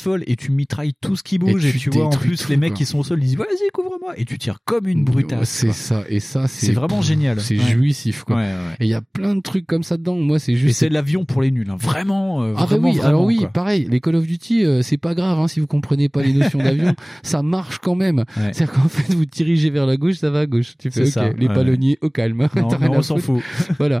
folle, et tu mitrailles tout ce qui bouge. Et Et, tu tu vois en plus tout, les mecs quoi. qui sont au sol, ils disent vas-y couvre-moi, et tu tires comme une brutasse. C'est ça. Et ça, c'est C'est vraiment génial. C'est Ouais. jouissif, quoi. Ouais. Et il y a plein de trucs comme ça dedans. Moi, c'est Et juste. c'est l'avion pour les nuls, hein. vraiment. Euh, Ah bah vraiment, oui, vraiment, alors oui, quoi. pareil, les Call of Duty, euh, c'est pas grave hein, si vous comprenez pas les notions d'avion, ça marche quand même. Ouais. C'est-à-dire qu'en fait, vous dirigez vers la gauche, ça va à gauche. Tu fais C'est ok, ça, les ouais. palonniers au calme. Non, à on s'en fout. voilà.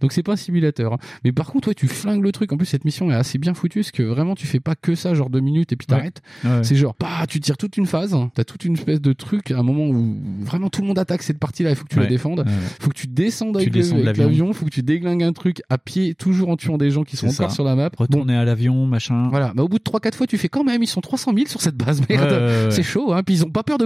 Donc c'est pas un simulateur. hein. Mais par contre, ouais, tu flingues le truc. En plus, cette mission est assez bien foutue, parce que vraiment, tu fais pas que ça, genre deux minutes et puis t'arrêtes. C'est genre, bah, tu tires toute une phase. T'as toute une espèce de truc, un moment où vraiment tout le monde attaque cette partie-là, il faut que tu la défendes. Faut que tu descendes avec, l'avion. faut que tu déglingues un truc à pied, toujours en tuant des gens qui sont encore. Sur la map. Retourner à l'avion, machin. Voilà, mais au bout de 3-4 fois, tu fais quand même, ils sont 300 000 sur cette base, merde. Ouais. C'est chaud, hein. Puis ils ont pas peur de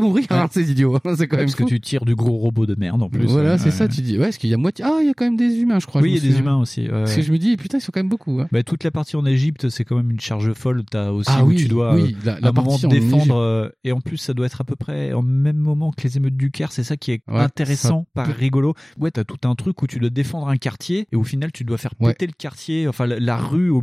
mourir, hein, ces idiots. C'est quand même parce que fou. tu tires du gros robot de merde en plus. Voilà, c'est ça, tu dis, ouais, parce qu'il y a moitié, ah, il y a quand même des humains, je crois. Oui, il y a des humains aussi. Parce que je me dis, putain, ils sont quand même beaucoup, hein. Bah, toute la partie en Égypte, c'est quand même une charge folle. T'as aussi Ah où tu dois euh, la- à la un moment partie en défendre. Euh, et en plus, ça doit être à peu près au même moment que les émeutes du Caire. C'est ça qui est intéressant, peut- rigolo. Ouais, t'as tout un truc où tu dois défendre un quartier et au final, tu dois faire péter le quartier, enfin la, la rue au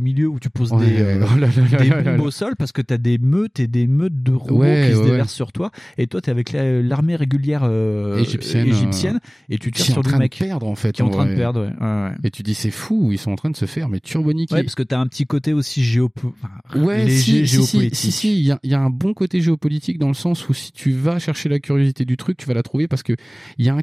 milieu où tu poses Ouais, des, euh, oh là là là des là là bombes là. au sol parce que t'as des meutes et des meutes de robots Ouais, qui se déversent sur toi. Et toi, t'es avec la- l'armée régulière euh, Égyptienne, égyptienne euh, et tu qui tires est sur en le train mec de perdre, en fait. qui est en train de perdre. Ouais. Ouais, ouais. Et tu dis, c'est fou, ils sont en train de se faire, mais turboniquer. Ouais, parce que t'as un petit côté aussi géopo... Ouais, léger si, si, si, géopolitique. si, si, il y a, il y a un bon côté géopolitique dans le sens où si tu vas chercher la curiosité du truc, tu vas la trouver parce que il y a un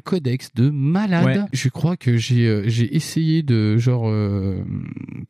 codex de malade. Ouais. Je crois que j'ai euh, j'ai essayé de genre euh,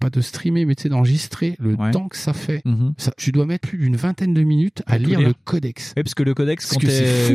pas de streamer, mais tu sais d'enregistrer le Ouais. temps que ça fait. Mhm. Ça, tu dois mettre plus d'une vingtaine de minutes à lire lire. le codex. Ouais, parce que le codex, Parce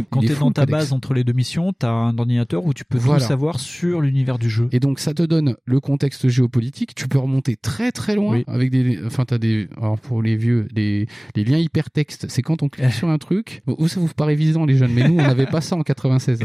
quand t'es fou, dans ta codex. base entre les deux missions, t'as un ordinateur où tu peux Voilà. tout savoir sur l'univers du jeu. Et donc ça te donne le contexte géopolitique. Tu peux remonter très très loin Oui. avec des, enfin t'as des, alors pour les vieux, les liens hypertextes. C'est quand on clique sur un truc. Vous ça vous paraît évident les jeunes, mais nous on n'avait pas ça en 96.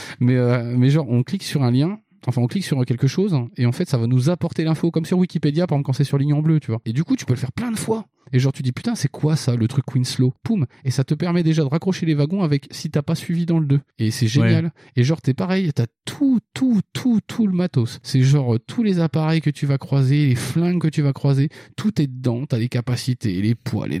Mais euh, mais genre on clique sur un lien. Enfin, on clique sur quelque chose et en fait, ça va nous apporter l'info comme sur Wikipédia, par exemple, quand c'est sur ligne en bleu, tu vois. Et du coup, tu peux le faire plein de fois. Et genre, tu dis putain, c'est quoi ça, le truc Winslow? Poum Et ça te permet déjà de raccrocher les wagons avec si t'as pas suivi dans le 2. Et c'est génial. Et genre, t'es pareil, t'as tout, tout, tout, tout le matos. C'est genre euh, tous les appareils que tu vas croiser, les flingues que tu vas croiser, tout est dedans. T'as les capacités, les poids, les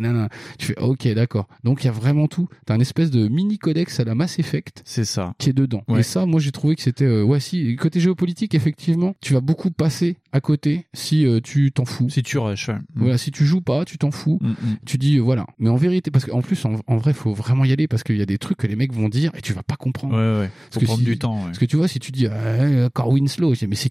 nanas. Tu fais ok, d'accord. Donc il y a vraiment tout. T'as un espèce de mini codex à la Mass Effect C'est ça. qui est dedans. Ouais. Et ça, moi, j'ai trouvé que c'était, euh, ouais, si, côté géopolitique, effectivement, tu vas beaucoup passer à côté si euh, tu t'en fous. Si tu rush. ouais. Voilà, si tu joues pas, tu t'en fous. Mm, mm. Tu dis, euh, voilà. Mais en vérité, parce qu'en plus, en, en vrai, faut vraiment y aller parce qu'il y a des trucs que les mecs vont dire et tu vas pas comprendre. Ouais, ouais. Faut que prendre si- du temps. ouais. Parce que tu vois, si tu dis, ah, encore Winslow, je dis, mais c'est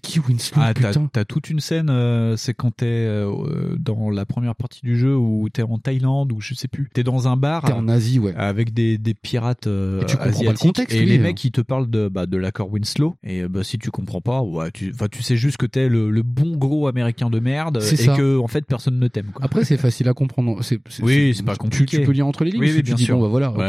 qui Winslow, Ah, t'as, putain? t'as toute une scène, euh, c'est quand t'es euh, dans la première partie du jeu où t'es en Thaïlande ou je sais plus. T'es dans un bar T'es en Asie, ouais. avec des, des pirates euh, Et tu comprends pas le asiatiques contexte, et les hein. mecs ils te parlent de, bah, de l'accord Winslow et euh, bah, si tu comprends pas, ouais, tu, tu sais juste que t'es le, le bon gros américain de merde C'est et ça. que en fait personne ne t'aime. Quoi. Après, c'est facile à comprendre. C'est, c'est- Oui, c'est pas compliqué. Tu, peux lire entre les lignes. Oui, oui, bien dis, sûr. bon, bah voilà. Ouais,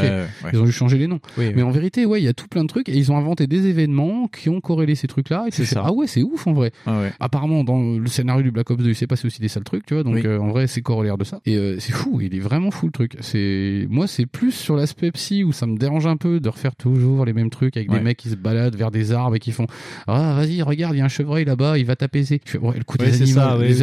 ouais. Ils ont juste changé les noms. Oui, Mais en vérité, ouais, il y a tout plein de trucs et ils ont inventé des événements qui ont corrélé ces trucs-là. Et tu C'est fais, ça. ah ouais, c'est ouf en vrai. Ah. Apparemment, dans le scénario du Black Ops 2, il s'est passé aussi des sales trucs, tu vois. Donc euh, en vrai, c'est corollaire de ça. Et euh, c'est fou. Il est vraiment fou le truc. C'est moi, c'est plus sur l'aspect psy où ça me dérange un peu de refaire toujours les mêmes trucs avec des mecs qui se baladent vers des arbres et qui font ah vas-y regarde, il y a un chevreuil là-bas, il va t'apaiser. Ouais, le coup des animaux, les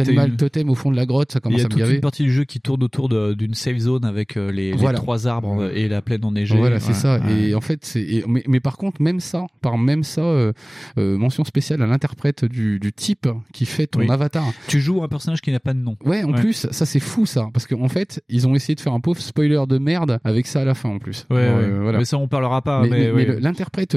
animaux totems au fond de la grotte, ça Il commence y a à me toute gaver. une partie du jeu qui tourne autour d'une safe zone avec euh, les, trois arbres euh, et la plaine enneigée. Voilà, c'est Ouais, ça. ouais. Et en fait, c'est. Mais, mais par contre, même ça, par même ça, euh, euh, mention spéciale à l'interprète du, du type qui fait ton Oui. avatar. Tu joues un personnage qui n'a pas de nom. Ouais, en Ouais. plus, ça c'est fou ça, parce qu'en fait, ils ont essayé de faire un pauvre spoiler de merde avec ça à la fin en plus. Ouais, euh, voilà. Mais ça on parlera pas. Mais, l'interprète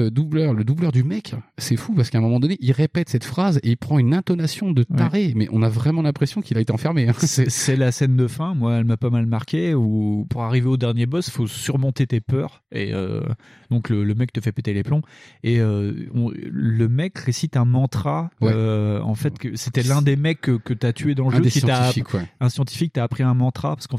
doubleur, le doubleur du mec, c'est fou parce qu'à un moment donné, il répète cette phrase et il prend une intonation de taré, mais on a vraiment l'impression qu'il a été enfermé. hein. c'est la scène de fin, moi elle m'a pas mal marqué, où pour arriver au dernier boss, faut surmonter tes peurs, et euh, donc le, le mec te fait péter les plombs, et euh, on- le mec récite un mantra, Ouais. euh, en fait c'était l'un des mecs que, que t'as tué dans le Un jeu, des qui t'a- scientifiques, ouais. un scientifique t'a appris un mantra, parce qu'en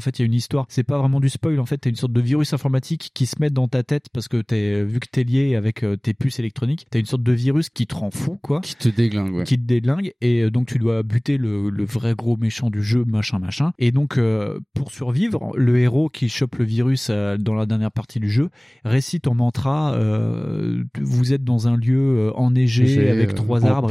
fait il y a une histoire, c'est pas vraiment du spoil, en fait t'as une sorte de virus informatique qui se met dans ta tête, parce que t'es, vu que t'es lié avec tes puces électroniques, t'as une sorte de virus qui te rend fou, quoi. Qui te déglingue, ouais. Qui te déglingue, et donc tu dois buter le, le vrai gros méchant du jeu, machin, machin. Et donc, euh, pour survivre, le héros qui chope le virus euh, dans la dernière partie du jeu récite en mantra euh, vous êtes dans un lieu euh, enneigé avec euh, trois arbres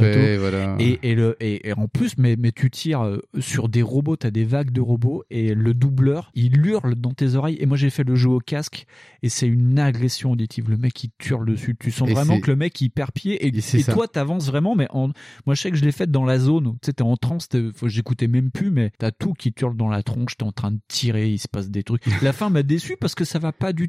paix, et tout. voilà. Et, et, le, et, et en plus, mais, mais tu tires euh, sur des robots, t'as des vagues de robots, et le doubleur, il hurle dans tes oreilles. Et moi, j'ai fait le jeu au casque, et c'est une agression auditive. Le mec, il hurle dessus. Tu sens vraiment que le mec, il perd pied, et, Et toi, t'avances vraiment, mais en... moi, je sais que je l'ai fait dans la zone, où, tu sais, t'es en transe, j'écoutais même plus, mais t'as tout qui hurle dans la tronche, t'es en train de tirer, il se passe des trucs. La fin m'a déçu parce que ça va pas du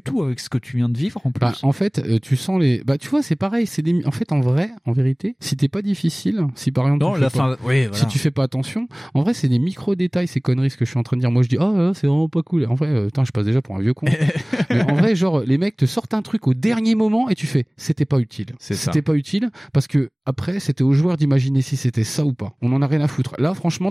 tout avec ce que tu viens de vivre en plus. Bah, en fait, euh, tu sens les. Bah, tu vois, c'est pareil. C'est des. En fait, en vrai, en vérité, si t'es pas difficile, si par exemple, Non, la pas- fin- oui, voilà. si tu fais pas attention, en vrai, c'est des micro détails, ces conneries, ce que je suis en train de dire. Moi, je dis, oh, c'est vraiment pas cool. En vrai, euh, putain, je passe déjà pour un vieux con. Mais en vrai, genre, les mecs te sortent un truc au dernier moment et tu fais, c'était pas utile. C'était pas utile parce que après, c'était aux joueurs d'imaginer si c'était ça ou pas. On en a rien à foutre. Là, franchement,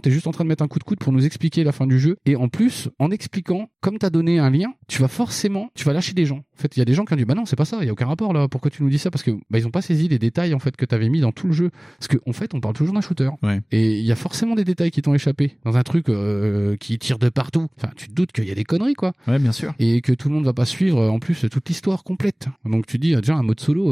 t'es juste en train de mettre un coup de coude pour nous expliquer la fin du jeu. Et en plus, en expliquant, comme t'as donné un lien, tu vas forcément, tu vas lâcher des gens. En fait, il y a des gens qui ont dit, bah non, c'est pas ça, il y a aucun rapport là. Pourquoi tu nous dis ça? Parce que bah, ils ont pas saisi les détails en fait que t'avais mis dans tout le jeu. Parce que en fait, on parle toujours d'un shooter. Et il y a forcément des détails qui t'ont échappé dans un truc euh, qui tire de partout. Enfin, tu te doutes qu'il y a des conneries quoi. Ouais, bien sûr. Et que tout le monde va pas suivre euh, en plus toute l'histoire complète. Donc tu dis ah, déjà un mode solo.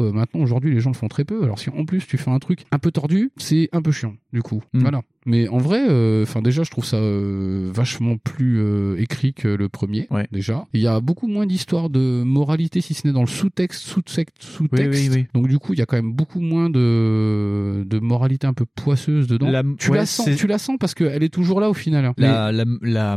euh, maintenant aujourd'hui les gens le font très peu. Alors si en plus tu fais un truc un peu tordu, c'est un peu chiant du coup. Mm. Voilà. Mais en vrai, euh, enfin déjà je trouve ça vachement plus écrit que le premier. Déjà, il y a beaucoup moins d'histoires de moralité si ce n'est dans le sous-texte, sous-texte, sous-texte. Oui, oui, oui. Donc du coup il y a quand même beaucoup moins de de moralité un peu poisseuse dedans. La- tu ouais, la sens, tu la sens parce qu'elle est toujours là au final. La, la, la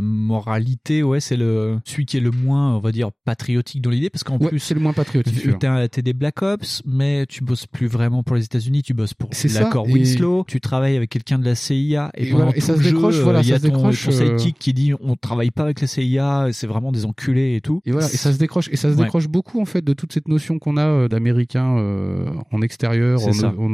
moralité, ouais, c'est le celui qui est le moins, on va dire, patriotique dans l'idée, parce qu'en Ouais, plus, c'est le moins patriotique. T'es des Black Ops, mais tu bosses plus vraiment pour les États-Unis, tu bosses pour l'accord et- Winslow. Tu travailles avec quelqu'un de la CIA et, Et pendant voilà, et tout ça le se jeu, décroche, euh, voilà, il y a ça se ton, décroche, ton euh, qui dit on travaille pas avec la CIA, c'est vraiment des enculés et tout. Et voilà, et ça se décroche, et ça se Ouais. Beaucoup en fait de toute cette notion qu'on a euh, d'américains euh, en extérieur, en,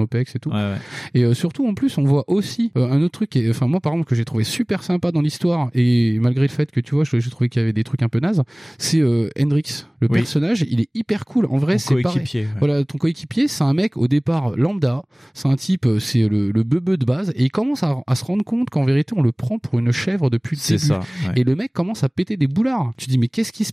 OPEX et tout. Ouais, ouais. Et euh, surtout en plus, on voit aussi un autre truc, qui est- enfin moi par exemple que j'ai trouvé super sympa dans l'histoire et malgré le fait que tu vois, je- j'ai trouvé qu'il y avait des trucs un peu nazes, c'est Hendrix, le Oui. personnage, il est hyper cool. En vrai, Ton c'est coéquipier, ouais. Voilà, ton coéquipier, c'est un mec au départ lambda, c'est un type, c'est le, le beubeu de base, et il commence à, à se rendre compte qu'en vérité, on le prend pour une chèvre depuis le début. ça, ouais. Et le mec commence à péter des boulards. Tu dis, mais qu'est-ce qui se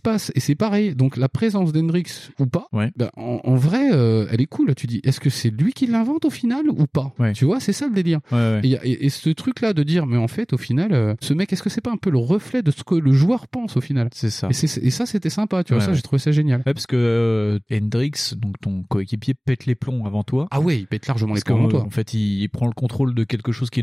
passe? Et c'est pareil. Donc la présence d'Hendrix ou pas, ben, en, en vrai, euh, elle est cool. Tu dis, est-ce que c'est lui qui l'invente au final ou pas? Tu vois, c'est ça le délire. ouais. Et, ce truc-là de dire, mais en fait, au final, euh, ce mec, est-ce que c'est pas un peu le reflet de ce que le joueur pense au final? C'est ça. Et, ça, c'était sympa. Tu vois, Ouais, ça, ouais. j'ai trouvé ça génial. Ouais, parce que euh, Hendrix, donc ton coéquipier, pète les plombs avant toi. Ah ouais, il pète largement les plombs avant toi. En fait, il, il prend le contrôle de quelque chose qu'il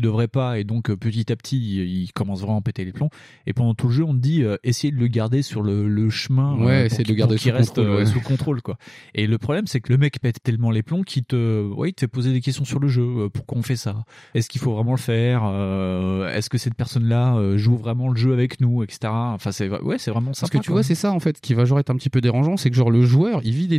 devrait pas, et donc euh, petit à petit, il, il commence vraiment à péter les plombs. Et pendant tout le jeu, on te dit, euh, essayez de le garder sur le, le chemin, Ouais, essayez de le garder qu'il sous reste contrôle, euh, ouais. sous contrôle, quoi. Et le problème, c'est que le mec pète tellement les plombs qu'il te, ouais, il te fait poser des questions sur le jeu. Euh, Pourquoi on fait ça? Est-ce qu'il faut vraiment le faire? Euh, Est-ce que cette personne-là joue vraiment le jeu avec nous, etc. Enfin, c'est ouais, c'est vraiment Parce sympa. que tu vois, c'est ça en fait qui va genre être un petit peu dérangeant, c'est que genre le joueur il vit des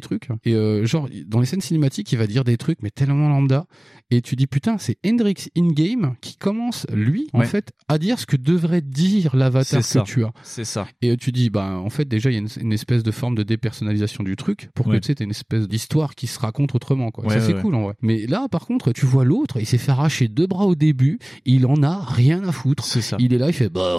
trucs et euh, genre dans les scènes cinématiques il va dire des trucs mais tellement lambda et tu dis putain c'est Hendrix in game qui commence lui en Ouais. fait à dire ce que devrait dire l'avatar que ça. tu as. C'est ça. Et tu dis bah en fait déjà il y a une, une espèce de forme de dépersonnalisation du truc pour Ouais. que tu sais t'aies une espèce d'histoire qui se raconte autrement quoi. Ouais, ça c'est ouais, cool en vrai. Mais là par contre tu vois l'autre il s'est fait arracher deux bras au début il en a rien à foutre. C'est ça. Il est là il fait bah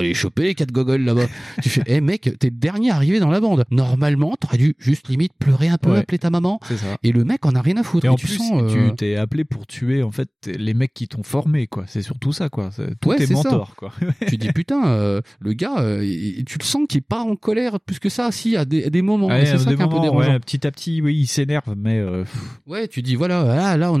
les choper les quatre gogoles là-bas. tu fais eh mec t'es le dernier arrivé dans la bande. Normalement t'aurais dû juste limite pleurer un peu Ouais. appeler ta maman. Ça. Et le mec en a rien à foutre. Et en tu plus, sens, euh, tu t'es appelé pour tuer en fait les mecs qui t'ont formé, quoi. C'est surtout ça, quoi. Tous Ouais, ça. mentors, quoi. tu dis putain, euh, le gars, euh, tu le sens qu'il est pas en colère plus que ça. Si, à des, à des moments, Ouais, et c'est ça des un peu dérangeant. ouais, petit à petit, oui, il s'énerve, mais euh, Ouais, tu dis voilà, là, là, on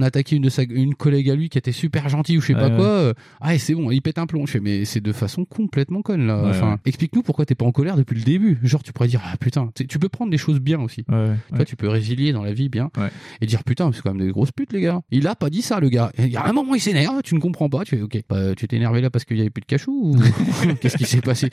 a attaqué une de sa, une collègue à lui qui était super gentille ou je sais pas Ouais, quoi. ah, et c'est bon, il pète un plomb. Je fais mais c'est de façon complètement conne là. Ouais, enfin, ouais. explique-nous pourquoi t'es pas en colère depuis le début. Genre, tu pourrais dire ah putain, tu peux prendre les choses bien aussi. ouais, Tu vois, tu peux résilier dans la vie bien Ouais. et dire putain, c'est quand même des grosses putes les gars. Il a pas dit ça le gars. Il y a un moment il s'énerve, tu ne comprends pas. Tu fais ok, bah, tu t'es énervé là parce qu'il y avait plus de cachou ou qu'est-ce qui s'est passé?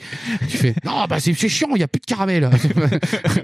Tu fais non bah c'est chiant, il y a plus de caramel.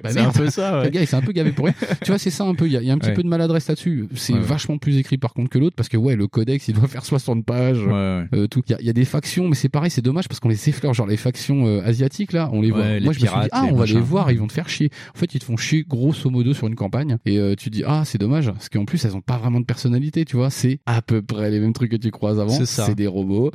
Bah, C'est un peu ça, ouais. Le gars il s'est un peu gavé pour rien. tu vois c'est ça un peu. Il y y a un petit Ouais. peu de maladresse là-dessus. C'est Ouais. vachement plus écrit par contre que l'autre parce que ouais le codex il doit faire 60 pages. Euh, tout. Il y a, il y a des factions mais c'est pareil c'est dommage parce qu'on les effleure genre les factions euh, asiatiques là on les voit. Les Moi je me suis dit ah on va les voir ils vont te faire chier. En fait ils te font chier grosso modo sur une campagne et euh, tu dis ah c'est dommage parce qu'en plus elles ont pas vraiment de personnalité tu vois c'est à peu près les mêmes trucs que tu croises avant. C'est ça. des robots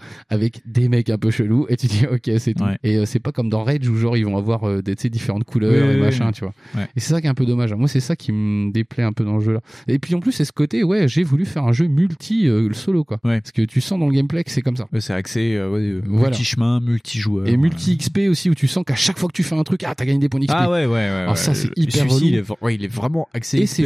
avec des mecs un peu chelous et tu dis ok c'est tout. Et euh, c'est pas comme dans Rage où genre ils vont avoir euh, des différentes couleurs et machin tu vois. C'est ça qui est un peu dommage. Moi, c'est ça qui me déplaît un peu dans le jeu là. Et puis en plus, c'est ce côté, ouais, j'ai voulu faire un jeu multi euh, solo quoi. Parce que tu sens dans le gameplay que c'est comme ça. c'est axé euh, ouais, euh, Voilà. multi-chemin, multi-joueur. Et multi XP aussi où tu sens qu'à chaque fois que tu fais un truc, ah t'as gagné des points XP. Ah ouais, ouais, ouais. Alors ouais. ça c'est hyper relou. il est, ouais, il est vraiment axé. Et c'est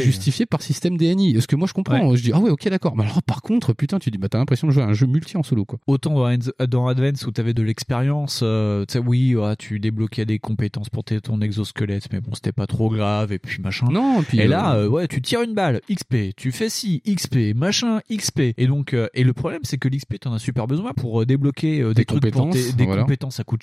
justifié par système DNI. Ce que moi je comprends. Je dis ah ouais ok d'accord. Mais alors par contre putain tu dis bah t'as l'impression de jouer à un jeu multi en solo quoi. Autant dans, Advance- où t'avais de l'expérience, euh, tu sais, oui, ouais, tu débloquais des compétences pour ton exosquelette, mais bon, c'était pas trop grave, et puis machin. Non, puis, et là, euh, euh, ouais, tu tires une balle, XP, tu fais ci, XP, machin, XP. Et donc, euh, et le problème, c'est que l'XP, t'en as super besoin pour débloquer des, Des trucs pour tes- compétences, des voilà. compétences, ça coûte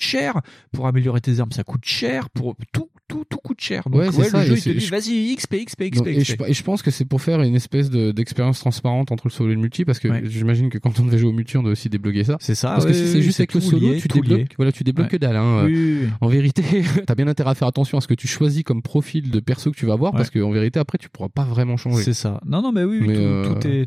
cher. Pour améliorer tes armes, ça coûte cher. Pour tout, tout, tout coûte cher. Donc, Ouais, c'est ça, le jeu, il te dit, je- vas-y, XP, XP, XP, Donc, et, je, et je pense que c'est pour faire une espèce de- d'expérience transparente entre le solo et le multi parce que Ouais. j'imagine que quand on devait jouer au multi on doit aussi débloquer ça C'est ça, parce que si c'est juste avec le solo lié, tu débloques lié. voilà tu débloques Ouais. que dalle hein. Oui, oui, oui. en vérité t'as bien intérêt à faire attention à ce que tu choisis comme profil de perso que tu vas avoir parce que en vérité après tu pourras pas vraiment changer C'est ça. Non, non, mais oui, oui, Mais, tout, euh, tout est,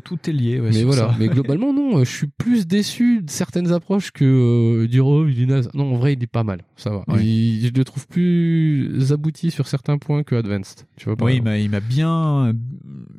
tout est lié. ouais, mais voilà ça. mais globalement non euh, je suis plus déçu de certaines approches que euh, dire oh il est naze non en vrai il est pas mal ça va je le trouve plus abouti sur certains points que Advanced tu vois Oui, il exemple. m'a, il m'a bien,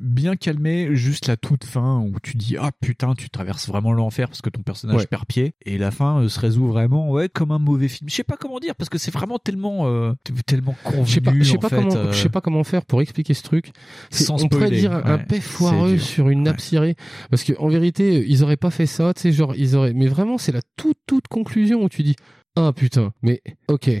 bien calmé juste la toute fin où tu dis ah putain tu traverses vraiment l'enfer parce que ton personnage Ouais. perd pied et la fin euh, se résout vraiment ouais comme un mauvais film. Je sais pas comment dire parce que c'est vraiment tellement euh, tellement convenu Je sais pas, fait, comment, euh, je sais pas comment faire pour expliquer ce truc. C'est- Sans on pourrait dire un, paix foireux sur une nappe cirée, parce que en vérité, ils auraient pas fait ça, tu sais, genre ils auraient. Mais vraiment, c'est la toute toute conclusion où tu dis ah putain, mais ok.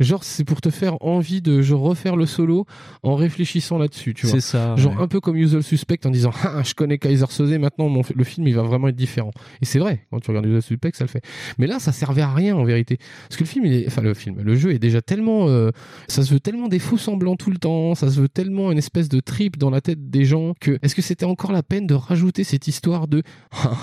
Genre c'est pour te faire envie de genre, refaire le solo en réfléchissant là-dessus, tu vois. C'est ça, Genre ouais. un peu comme Usual Suspect en disant ah je connais Kaiser Soze maintenant mon, le film il va vraiment être différent. Et c'est vrai quand tu regardes Usual Suspect ça le fait. Mais là ça servait à rien en vérité parce que le film il est enfin le film le jeu est déjà tellement euh, ça se veut tellement des faux semblants tout le temps, ça se veut tellement une espèce de trip dans la tête des gens que est-ce que c'était encore la peine de rajouter cette histoire de ah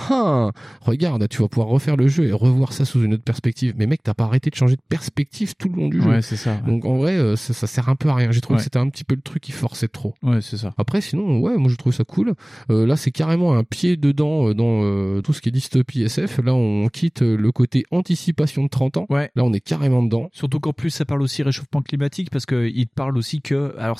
ah regarde tu vas pouvoir refaire le jeu et revoir ça sous une autre perspective. Mais mec t'as pas arrêté de changer de perspective tout le long du jeu. Ouais, c'est ça. Donc en vrai euh, ça, ça sert un peu à rien. J'ai trouvé que c'était un petit peu le truc qui forçait trop. Ouais, c'est ça. Après, sinon, ouais, moi je trouve ça cool. Euh, là, c'est carrément un pied dedans euh, dans euh, tout ce qui est dystopie SF. Là, on quitte euh, le côté anticipation de 30 ans. Ouais. Là, on est carrément dedans. Surtout qu'en plus ça parle aussi réchauffement climatique parce que il te parle aussi que alors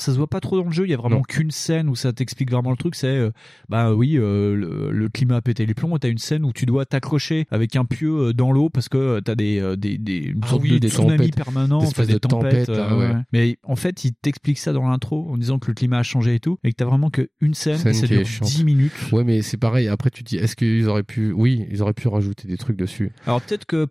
ça se voit pas trop dans le jeu, il y a vraiment qu'une scène où ça t'explique vraiment le truc, c'est euh, bah oui euh, le, le climat a pété les plombs t'as une scène où tu dois t'accrocher avec un pieu dans l'eau parce que t'as des des des Ah oui, de des tempêtes, permanent, des de là, euh, ouais. ouais. Mais en fait il t'explique ça dans l'intro en disant que le climat a changé et tout et que t'as vraiment qu'une scène, Scène ça dure chiante. 10 minutes. Ouais, mais c'est pareil. Après, tu te dis, est-ce qu'ils auraient pu, oui, ils auraient pu rajouter des trucs dessus. Alors peut-être que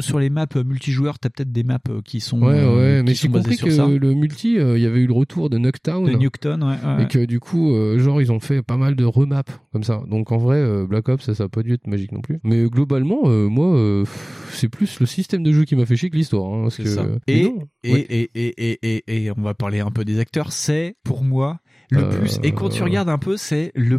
sur les maps euh, multijoueurs, t'as peut-être des maps euh, qui sont Ouais, euh, ouais, mais qui j'ai compris que ça. le multi, euh, il y avait eu le retour de Nuketown. De Nuketown, ouais, ouais. Et que du coup, euh, genre, ils ont fait pas mal de remaps comme ça. Donc en vrai, euh, Black Ops, ça, ça a pas dû être magique non plus. Mais globalement, euh, moi, euh, c'est plus le système de jeu qui m'a fait chier que l'histoire. Hein, parce C'est que, ça. euh, Et, et, ouais. et, et, et, et, on va parler un peu des acteurs, c'est pour moi le Euh, plus. Et quand tu regardes un peu, c'est le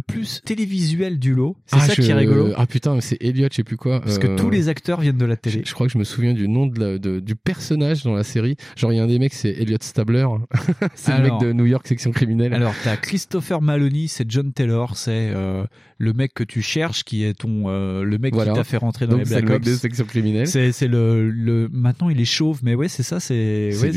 plus télévisuel du lot. C'est Ah, ça qui est rigolo. Ah putain, mais c'est Elliot, je sais plus quoi. Parce que Euh, tous les acteurs viennent de la télé. Je, je crois que je me souviens du nom de la- de- du personnage dans la série. Genre, il y a un des mecs, c'est Elliot Stabler. c'est le mec de New York section criminelle. Alors, t'as Christopher Maloney, c'est John Taylor, c'est euh, le mec que tu cherches, qui est ton euh, le mec Voilà. qui t'a fait rentrer dans Donc, les c'est Black le mec Ops. de section criminelle. C'est c'est le le maintenant il est chauve, mais ouais c'est ça, c'est C'est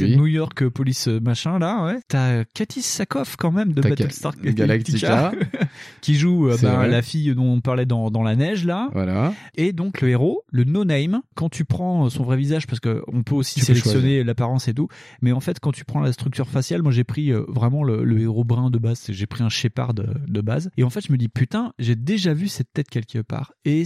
ouais. New York euh, Police euh, machin là. Ouais. T'as Katis Sakoff quand même de Battlestar Ga- Galactica. qui joue euh, bah, la fille dont on parlait dans, dans la neige là. Voilà. Et donc le héros, le no name, quand tu prends son vrai visage, parce que on peut aussi Tu sélectionner l'apparence et tout, mais en fait quand tu prends la structure faciale, moi j'ai pris euh, vraiment le, le héros brun de base, j'ai pris un Shepard de, de base, et en fait je me dis putain, j'ai déjà vu cette tête quelque part, et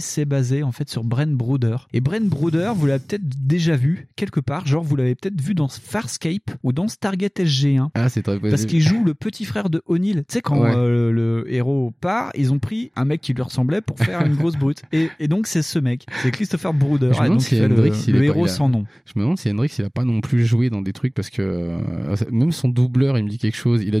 c'est basé en fait sur Brent Brooder. Et Brent Brooder, vous l'avez peut-être déjà vu quelque part, genre vous l'avez peut-être vu dans Farscape ou dans Stargate SG1. Ah, c'est très Parce possible. qu'il joue le petit frère de O'Neill. Tu sais, quand Ouais. euh, le héros part, ils ont pris un mec qui lui ressemblait pour faire une grosse brute. Et, et donc, c'est ce mec. C'est Christopher Brooder. Je me demande si le, Hendrix, il le pas- héros il a- sans nom. Je me demande si Hendrix il a pas non plus joué dans des trucs parce que euh, même son doubleur il me dit quelque chose. Il a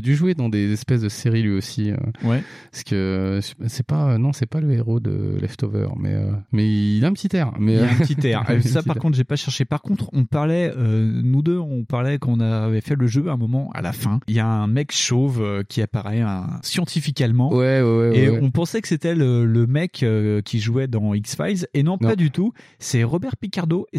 dû jouer dans des espèces de séries lui aussi. euh, Ouais. Parce que c'est pas non c'est pas le héros de Leftover mais mais il a un petit air. Mais Il a un petit air. ça, par contre, j'ai pas cherché. Par contre, on parlait, nous deux, on, parlait qu'on avait fait le jeu à un moment à la fin. Il y a un mec chauve euh, qui apparaît un scientifique allemand. Ouais, ouais, ouais. Et on pensait que c'était le, le mec euh, qui jouait dans X-Files. Et non, Non. pas du tout. C'est Robert Picardo et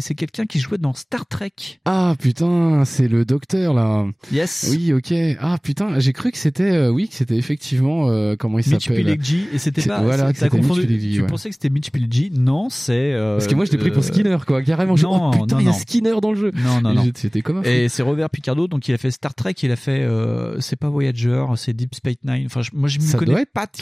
c'est quelqu'un qui jouait dans Star Trek. Ah putain, c'est le docteur là. Yes. Oui, ok. Ah putain, j'ai cru que c'était, euh, oui, que c'était effectivement euh, comment il Mitch s'appelle? Pileggi. Et c'était pas. Voilà, t'as Mitch confondu. Pileggi, tu pensais que c'était Mitch Pileggi? Non, c'est. euh, Parce que moi je l'ai pris pour Skinner quoi, carrément. J'ai- Non, oh, putain, il y a non. Skinner dans le jeu. Non, non, non. j'étais- C'était comme. Et c'est Robert Picardo, donc il a fait Star Trek, il a fait, euh, c'est pas Voyager, c'est Deep Space Nine. Enfin, je- moi je me connais pas Deep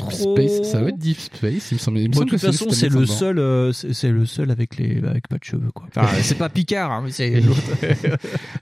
trop. Space, ça doit être Deep Space, il me semble. Il me Bon, semble de toute façon, c'est le seul, euh, c'est le seul avec les, avec pas de cheveux, quoi. Enfin, c'est pas Picard, hein, mais c'est l'autre.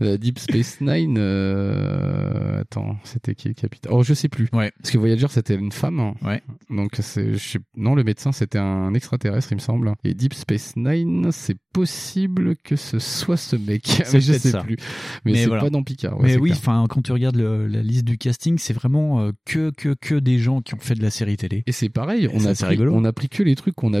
Deep Space Nine, euh... attends, c'était qui le capitaine? Oh, je sais plus. Ouais. Parce que Voyager, c'était une femme. hein. Ouais. Donc, c'est, je sais... non, le médecin, c'était un extraterrestre, il me semble. Et Deep Space Nine, c'est possible que ce soit ce mec. Mais je sais ça. plus. Mais, c'est voilà. pas dans Picard. ouais, mais oui, enfin, quand tu regardes le- la liste du casting, c'est vraiment euh, que, que, que des gens qui ont fait de la série télé. Et c'est pareil, on a, pris, rigolo. on a pris que les trucs qu'on a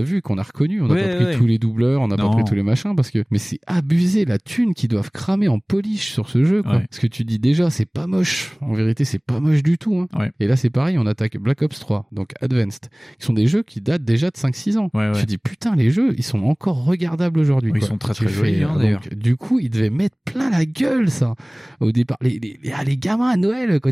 vus, qu'on a reconnus. On n'a Ouais, pas pris ouais. tous les doubleurs, on n'a pas pris tous les machins parce que, mais c'est abusé la thune qu'ils doivent cramer en polish sur ce jeu, quoi. Parce que tu dis déjà, c'est pas moche. En vérité, c'est pas moche du tout, hein. Ouais. Et là, c'est pareil, on attaque Black Ops 3, donc Advanced, qui sont des jeux qui datent déjà de 5-6 ans. Ouais, ouais. Tu dis, putain, les jeux, ils sont encore regardables aujourd'hui, Oui, ils sont très, très jolis, hein, d'ailleurs. Du coup, ils devaient mettre plein la gueule, ça. Au départ, les, les, les, ah, les gamins à Noël, quand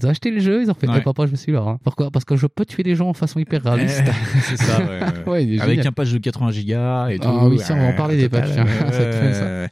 ils ont acheté le jeu, ils ont fait, Ouais. Eh, papa, je suis là, hein. Pourquoi? Parce que je peux tuer les gens en façon hyper réaliste. c'est ça, ouais, il Avec un patch de 80 gigas et tout. Ah oui, ça, on va en parler des patchs, ouais.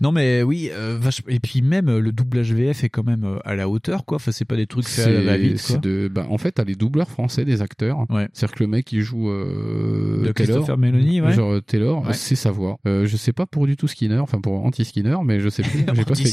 Non, mais oui, euh, vache- et puis même euh, le doublage VF est quand même euh, à la hauteur, quoi. Enfin, c'est pas des trucs faits à la de, bah, en fait, t'as les doubleurs français des acteurs. C'est-à-dire que le mec qui joue euh, De Taylor, Christopher Meloni, ouais. genre euh, Taylor, c'est sa voix. Euh, je sais pas pour du tout Skinner, enfin pour anti-Skinner, mais je sais plus. J'ai pas fait-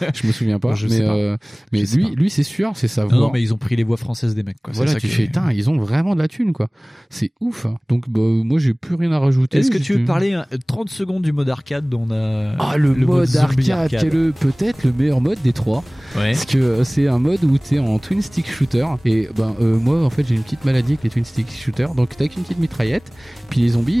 Je me souviens pas. Je mais sais pas. euh, mais Je sais lui, pas. lui c'est sûr, c'est sa voix. Non, non, mais ils ont pris les voix françaises des mecs, quoi. C'est voilà, ça tu qui fais, est- putain, ils ont vraiment de la thune, quoi. C'est ouf. hein. Donc, bah, moi, j'ai plus rien à rajouter. Est-ce que tu veux parler hein, 30 secondes du mode arcade dont on a Ah, le, mode, zombie arcade, qui est le- peut-être le meilleur mode des trois. Ouais. Parce que euh, c'est un mode où t'es en twin stick shooter. Et ben, euh, moi, en fait, j'ai une petite maladie avec les twin stick shooters. Donc, t'as qu'une petite mitraillette. Puis les zombies,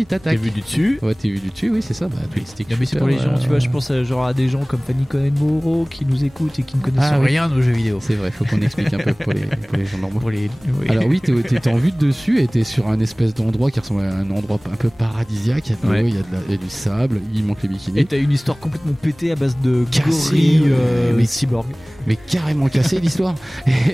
ils t'attaquent. T'es vu du dessus? Ouais, t'es vu du dessus, oui, c'est ça. Bah, twin stick Non, mais c'est shooter, pour les gens, euh, tu vois, je pense à, genre à des gens comme Fanny Cohen Qui nous écoutent et qui ne connaissent Ah, oui. rien aux jeux vidéo. C'est vrai, faut qu'on explique un peu pour les, pour les gens normaux. Pour les, oui. Alors oui, t'es en vue de dessus et t'es sur un espèce d'endroit qui ressemble à un endroit un peu paradisiaque. Il y a, de l'eau, Ouais. il y a, de la- il y a du sable, il manque les bikinis. Et t'as une histoire complètement pétée à base de gorilles euh, mais- cyborg. Mais carrément cassé l'histoire.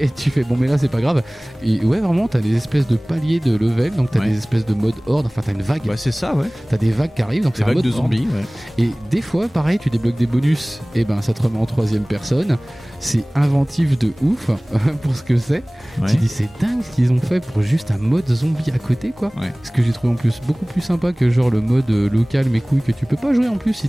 Et tu fais bon mais là c'est pas grave. Et ouais vraiment t'as des espèces de paliers de level, donc t'as Ouais. des espèces de mode horde, enfin t'as une vague. Ouais, c'est ça, ouais. T'as des vagues qui arrivent, donc c'est un mode de zombies, ouais. Et des fois pareil tu débloques des bonus, et ben ça te remet en troisième personne. C'est inventif de ouf pour ce que c'est. Tu dis c'est dingue ce qu'ils ont fait pour juste un mode zombie à côté quoi. Ouais. Ce que j'ai trouvé en plus beaucoup plus sympa que genre le mode euh, local mes couilles que tu peux pas jouer en plus si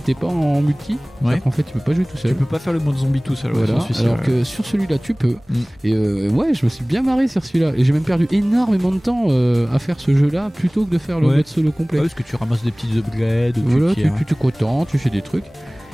t'es pas en multi. Ouais. En fait tu peux pas jouer tout seul. Tu peux pas faire le mode zombie tout seul. ouais, Voilà. Alors que sur celui-là, tu peux. Mm. Et euh, ouais, je me suis bien marré sur celui-là. Et j'ai même perdu énormément de temps euh, à faire ce jeu-là plutôt que de faire le mode solo complet. Ouais, parce que tu ramasses des petites upgrades. voilà, tu, es content, tu fais des trucs.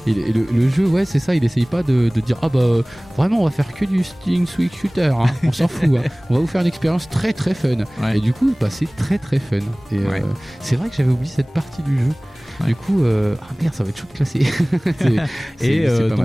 Et, le- jeu, ouais, c'est ça, il essaye pas de, de dire Ah bah euh, vraiment, on va faire que du Sting Swing Shooter, hein. on s'en fout. hein. On va vous faire une expérience très très fun. Ouais. Et du coup, bah, c'est très très fun. Et euh, Ouais. c'est vrai que j'avais oublié cette partie du jeu. Ouais. Du coup, euh, ah merde, ça va être chaud de classer. Et euh, dans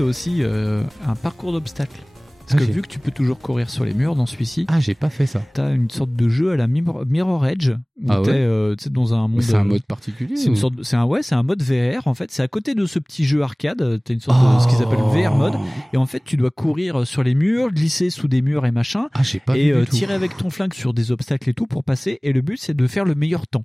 aussi euh, un parcours d'obstacles. Ah, Parce que j'ai- vu que tu peux toujours courir sur les murs dans celui-ci, Ah, j'ai pas fait ça. t'as une sorte de jeu à la Mirror, Edge où Ah ouais t'es euh, dans un monde. C'est un euh, mode particulier C'est une sorte, c'est un ouais, c'est un mode VR en fait. C'est à côté de ce petit jeu arcade. T'as une sorte de ce qu'ils appellent Oh. VR mode. Et en fait, tu dois courir sur les murs, glisser sous des murs et machin, Ah, j'ai pas et euh, tirer avec ton flingue sur des obstacles et tout pour passer. Et le but, c'est de faire le meilleur temps.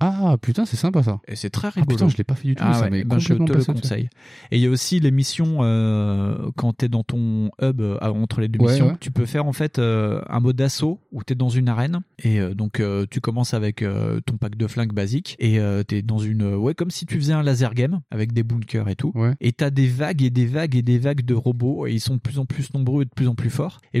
Ah putain, c'est sympa ça. Et c'est très Ah rigolo. putain, je l'ai pas fait du tout. Ah ça ouais, ben je te le conseille. Et il y a aussi les missions euh, quand t'es dans ton hub entre les deux Ouais, missions. ouais. Tu peux faire en fait euh, un mode d'assaut où t'es dans une arène et euh, donc euh, tu commences avec ton pack de flingues basique et euh, t'es dans une ouais comme si tu faisais un laser game avec des bunkers et tout. Ouais. Et t'as des vagues et des vagues et des vagues de robots et ils sont de plus en plus nombreux et de plus en plus forts. Et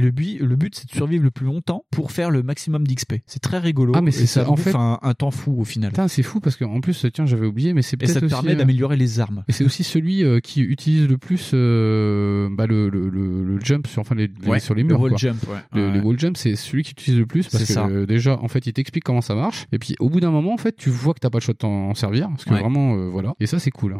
le but le but c'est de survivre le plus longtemps pour faire le maximum d'XP. C'est très rigolo. Ah, mais c'est ça, en bouffe fait- un, un temps fou au final. C'est fou parce qu'en plus, tiens, j'avais oublié, mais c'est Et peut-être ça te aussi, permet d'améliorer les armes. Et c'est aussi celui qui utilise le plus bah, le, le, le, le jump sur enfin les, les Ouais. Sur les le murs. wall quoi. jump, ouais. Le, Ouais. les wall jump, c'est celui qui utilise le plus parce que ça. euh, déjà, en fait, il t'explique comment ça marche. Et puis, au bout d'un moment, en fait, tu vois que t'as pas le choix de t'en servir parce que vraiment, euh, voilà. Et ça, c'est cool. hein.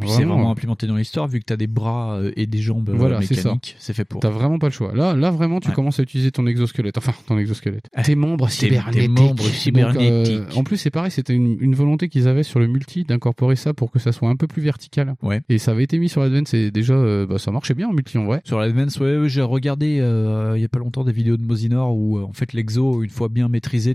Puis c'est vraiment euh, implémenté dans l'histoire, vu que tu as des bras et des jambes Voilà, c'est ça. mécaniques, c'est fait pour. T'as vraiment pas le choix. Là, là vraiment, tu commences à utiliser ton exosquelette. Enfin, ton exosquelette. Tes membres tes cybernétiques. membres Donc, euh, cybernétiques. en plus, c'est pareil, c'était une, une volonté qu'ils avaient sur le multi d'incorporer ça pour que ça soit un peu plus vertical. Ouais. Et ça avait été mis sur l'Advance et déjà, euh, bah, ça marchait bien en multi en vrai. Sur l'Advance, ouais, ouais, j'ai regardé euh, il y a pas longtemps des vidéos de Mosinor où euh, en fait l'exo, une fois bien maîtrisé,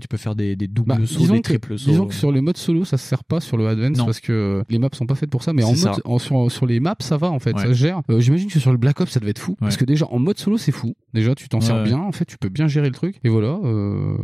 tu peux faire des, des doubles Bah, sauts, des triples sauts. disons que sur les modes solo, ça se sert pas sur le Advance Non. parce que euh, les maps sont pas faites pour ça. Mais en mode, en- sur, sur les maps, ça va en fait, Ouais. ça se gère. Euh, J'imagine que sur le Black Ops, ça devait être fou. Parce que déjà, en mode solo, c'est fou. Déjà, tu t'en sers Ouais. bien. En fait, tu peux bien gérer le truc. Et voilà, euh,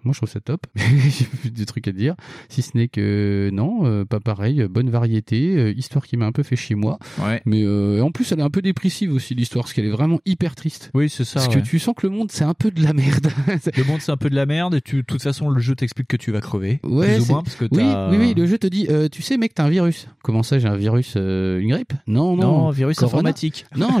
moi je trouve ça top. J'ai plus des trucs à dire. Si ce n'est que non, euh, pas pareil. Bonne variété. euh, histoire qui m'a un peu fait chier moi. Ouais. Mais euh, en plus, elle est un peu dépressive aussi l'histoire parce qu'elle est vraiment hyper triste. Oui, c'est ça. Parce ouais. que tu sens que le monde, c'est un peu de la merde. Le monde c'est un peu de la merde et tu, de toute façon le jeu t'explique que tu vas crever. Ouais, plus ou moins parce que oui, oui, oui, le jeu te dit, euh, tu sais, mec, t'as un virus. Comment ça, j'ai un virus, euh, une grippe? Non, non. Non, virus Corona? informatique. Non,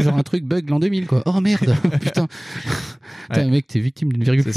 genre un truc bug l'an 2000, quoi. Oh merde, putain. Putain, Ouais. mec, t'es victime d'une virgule. Donc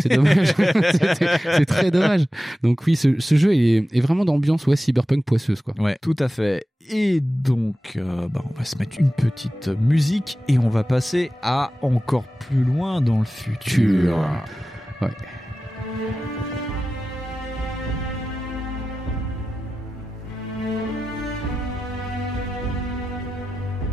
c'est dommage. C'est- c'est très dommage. Donc oui, ce, ce jeu est, est vraiment d'ambiance, ouais, cyberpunk poisseuse, quoi. Ouais, tout à fait. Et donc, euh, bah, on va se mettre une petite musique et on va passer à encore plus loin dans le futur.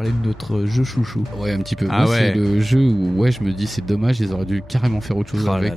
Parler de notre jeu chouchou. Ouais, un petit peu. Ah ouais. c'est le jeu où, ouais, je me dis, c'est dommage, ils auraient dû carrément faire autre chose Oh là avec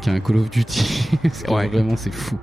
qu'un Call of Duty. Ouais. Vraiment, c'est fou.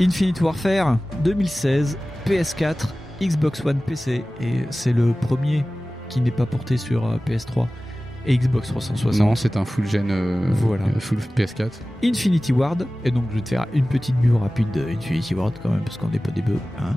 Infinite Warfare 2016, PS4, Xbox One PC et c'est le premier qui n'est pas porté sur euh, PS3 et Xbox 360. Non, c'est un full gen, euh, Voilà. euh, full PS4. Infinity Ward, et donc je vais te faire une petite bio rapide de Infinity Ward quand même, parce qu'on n'est pas des bœufs. hein.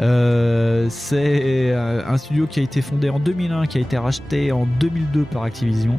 Euh, c'est un studio qui a été fondé en 2001, qui a été racheté en 2002 par Activision,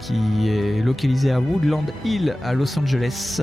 qui est localisé à Woodland Hill à Los Angeles.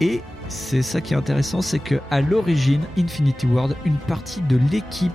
Et c'est ça qui est intéressant, c'est que à l'origine, Infinity Ward, une partie de l'équipe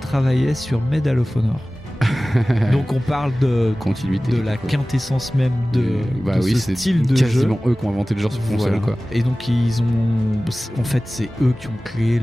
travaillait sur Medal of Honor. Donc on parle de continuité de la quintessence même de, bah de oui, ce style de jeu. quasiment eux qui ont inventé le genre sur console, Voilà. quoi. Et donc ils ont, en fait, c'est eux qui ont créé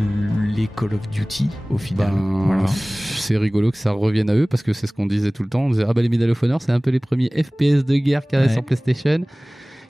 les Call of Duty au final. Ben, Voilà. C'est rigolo que ça revienne à eux parce que c'est ce qu'on disait tout le temps. On disait ah bah les Medal of Honor c'est un peu les premiers FPS de guerre a Ouais. sur PlayStation.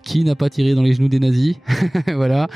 Qui n'a pas tiré dans les genoux des nazis Voilà.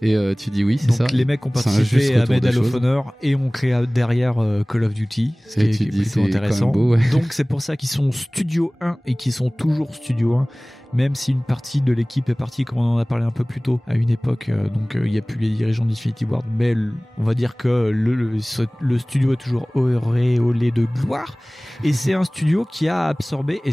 Et euh, tu dis oui, c'est Donc ça. les mecs ont participé à Medal of. Honor et ont créé derrière euh, Call of Duty, ce qui est, qui plutôt intéressant. beau, ouais. Donc c'est pour ça qu'ils sont Studio 1 et qu'ils sont toujours Studio 1, même si une partie de l'équipe est partie, comme on en a parlé un peu plus tôt, à une époque. euh, donc euh, il n'y a plus les dirigeants d'Infinity Ward, mais on va dire que le, le, ce- le studio est toujours auréolé de gloire. Et c'est un studio qui a absorbé, et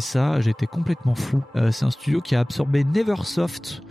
ça j'étais complètement fou, euh, c'est un studio qui a absorbé Neversoft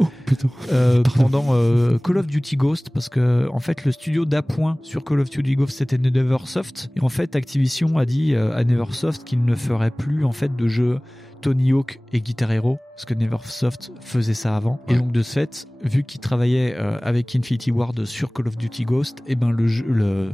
euh, pendant euh, Call of Duty Ghost parce que en fait le studio d'appoint sur Call of Duty Ghost c'était Neversoft et en fait Activision a dit à Neversoft qu'il ne ferait plus en fait de jeux Tony Hawk et Guitar Hero parce que Neversoft faisait ça avant et donc de ce fait vu qu'il travaillait euh, avec Infinity Ward sur Call of Duty Ghost et ben le jeu le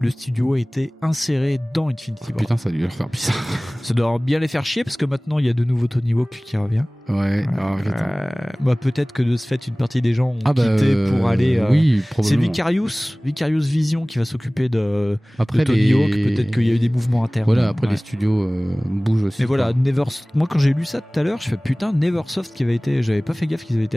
le studio a été inséré dans Infinity Ward. Putain, ça a dû leur faire bizarre. Ça doit bien les faire chier parce que maintenant il y a de nouveau Tony Hawk qui revient. Ouais. ah. Euh, bah peut-être que de ce fait une partie des gens ont Ah bah, quitté euh, pour aller. euh, oui, c'est. Vicarious, Vicarious Vision qui va s'occuper de, Après de Tony les- Hawk. Peut-être qu'il y a eu des mouvements internes. Voilà, après Ouais. les studios euh, bougent aussi. Mais voilà. Never... moi quand j'ai lu ça tout à l'heure, je fais putain Neversoft qui avait été, j'avais pas fait gaffe qu'ils avaient été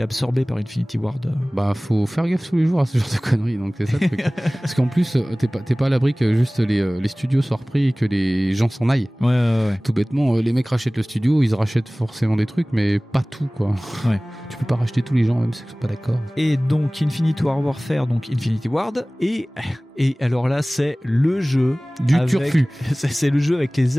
absorbés par Infinity Ward. Bah, faut faire gaffe tous les jours à ce genre de conneries, donc c'est ça le truc. Parce qu'en plus, t'es pas, t'es pas à l'abri que juste les, les studios soient repris et que les gens s'en aillent. Ouais, ouais, ouais. Tout bêtement, les mecs rachètent le studio, ils rachètent forcément des trucs, mais pas tout, quoi. Ouais. Tu peux pas racheter tous les gens, même si ils sont pas d'accord. Et donc Infinity War Warfare, donc Infinity Ward, et, et alors là c'est le jeu Du avec- turfu. C'est le jeu avec les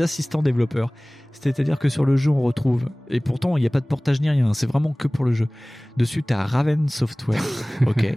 assistants développeurs. C'est-à-dire que sur le jeu on retrouve, et pourtant il n'y a pas de portage ni rien, c'est vraiment que pour le jeu. Dessus t'as Raven Software, ok.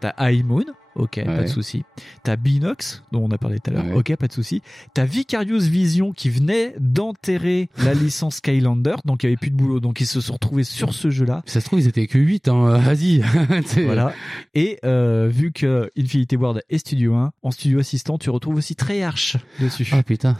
T'as High Moon, ok, pas de souci. T'as Binox, dont on a parlé tout à l'heure, Ouais. ok, pas de souci. T'as Vicarious Vision qui venait d'enterrer la licence Skylander, donc il n'y avait plus de boulot, donc ils se sont retrouvés sur ce jeu-là. Ça se trouve, ils étaient que 8, hein, vas-y. Voilà. Et euh, vu que Infinity Ward est Studio 1, en Studio Assistant, tu retrouves aussi Treyarch dessus. Ah putain.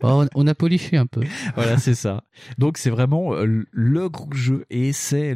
Bon, on, a poliché un peu. voilà, c'est ça. Donc c'est vraiment euh, le gros jeu et c'est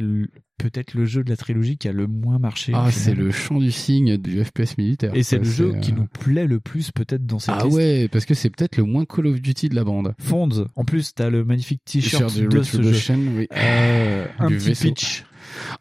peut-être le jeu de la trilogie qui a le moins marché. Ah, c'est le champ du signe du FPS militaire. Et c'est le jeu euh, qui nous plaît le plus peut-être dans cette Ah liste. ouais, parce que c'est peut-être le moins Call of Duty de la bande. Fonds. En plus, t'as le magnifique t-shirt T-shirt de ce jeu. Oui. Euh, un Du petit vaisseau. pitch.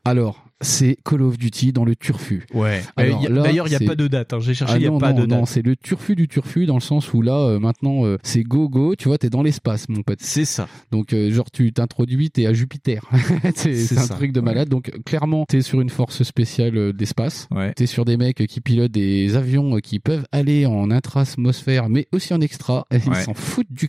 Alors, c'est Call of Duty dans le turfu. Ouais. D'ailleurs, il n'y a pas de date. hein. J'ai cherché, Ah il n'y a non, pas non, de date. non, c'est le turfu du turfu dans le sens où là, euh, maintenant, euh, c'est go go. Tu vois, t'es dans l'espace, mon pote. C'est ça. Donc, euh, genre, tu t'introduis, t'es à Jupiter. c'est un truc de ouais. malade. Donc, clairement, t'es sur une force spéciale d'espace. Ouais. T'es sur des mecs qui pilotent des avions qui peuvent aller en intra-atmosphère, mais aussi en extra. Ils Ouais. s'en foutent du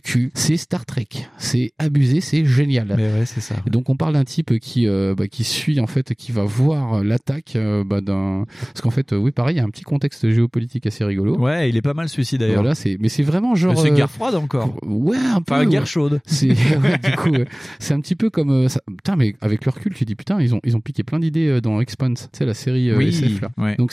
cul. C'est Star Trek. C'est abusé, c'est génial. Mais ouais, c'est ça. Donc on parle d'un type qui bah, qui suit en fait, qui va voir l'attaque euh, bah, d'un. Parce qu'en fait, euh, oui, pareil, il y a un petit contexte géopolitique assez rigolo. Ouais, il est pas mal celui-ci d'ailleurs. Voilà, c'est mais c'est vraiment genre. C'est euh, guerre froide encore. Ouais, un peu. Enfin, guerre chaude. C'est ouais, du coup, c'est un petit peu comme ça. Putain, mais avec le recul, tu dis putain, ils ont ils ont piqué plein d'idées dans Expanse, tu sais la série Oui, SF là. ouais. Donc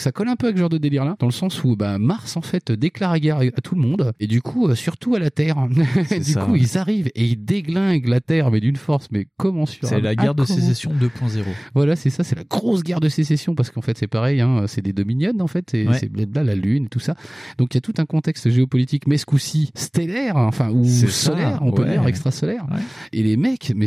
ça colle un peu avec ce genre de délire là, dans le sens où bah Mars en fait déclare la guerre à tout le monde et du coup surtout à la Terre. du ça, coup, ils arrivent et ils déglinguent la Terre mais d'une force mais comment sur C'est la guerre de sécession 2.0. voilà, c'est ça, c'est la grosse guerre de sécession parce qu'en fait c'est pareil, hein, c'est des dominions en fait, c'est Ouais. blabla, la lune et tout ça. Donc il y a tout un contexte géopolitique, mais ce coup-ci stellaire, enfin ou C'est ça, solaire, on peut ouais. dire extrasolaire. Ouais. Et les mecs, mais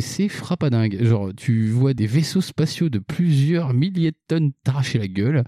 c'est frappadingue. Genre tu vois des vaisseaux spatiaux de plusieurs milliers de tonnes t'arracher la gueule,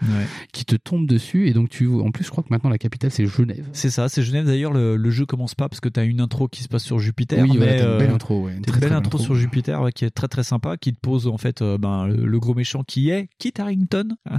qui te tombent dessus et donc tu en plus je crois que maintenant la capitale c'est Genève. C'est ça, c'est Genève. D'ailleurs, le, le jeu commence pas parce que t'as une intro qui se passe sur Jupiter. Oui, mais, voilà, une euh, belle intro, une très, belle très intro sur. Jupiter qui est très très sympa, qui te pose en fait euh, ben, le, le gros méchant qui est Kit Harington.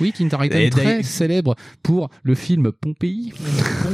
Oui, Kit Harington Et très célèbre pour le film Pompéi.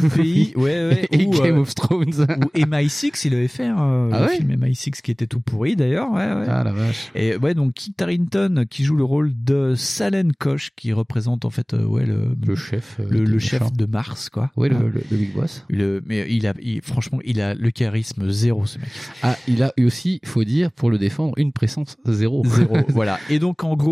Pompéi, ouais, ouais. et ou, Game euh, of Thrones. ou MI6, il avait fait Ah le ouais film MI6 qui était tout pourri d'ailleurs. Ouais, ouais. Ah la vache. Et ouais, donc Kit Harington qui joue le rôle de Salen Koch qui représente en fait euh, ouais le Le chef. euh, le, chef méchants. de Mars quoi. Ouais, le, Hein. le, Big Boss. Le- mais il a, il- franchement, il a le charisme zéro, ce mec. Ah, il a eu aussi, faut dire, pour le défendre, une présence zéro. Zéro, voilà. Et donc, en gros,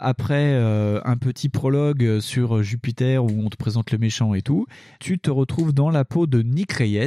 après euh, un petit prologue sur Jupiter où on te présente le méchant et tout, tu te retrouves dans la peau de Nick Reyes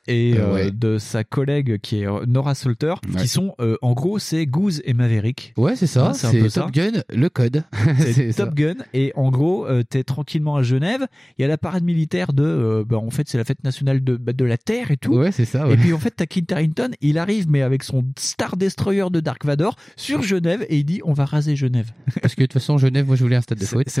et Euh, euh, ouais. de sa collègue qui est euh, Nora Salter, Ouais. qui sont, euh, en gros, c'est Goose et Maverick. Ouais, c'est ça. Hein, c'est un c'est peu Top ça. Gun, le code. C'est ça. Top Gun et en gros t'es tranquillement à Genève il y a la parade militaire de bah, en fait c'est la fête nationale de, bah, de la Terre et tout Ouais, c'est ça. ouais. et puis en fait t'as Kit Harington il arrive mais avec son Star Destroyer de Dark Vador sur Genève et il dit on va raser Genève Parce que de toute façon, Genève, moi, je voulais un stade de foot. c'est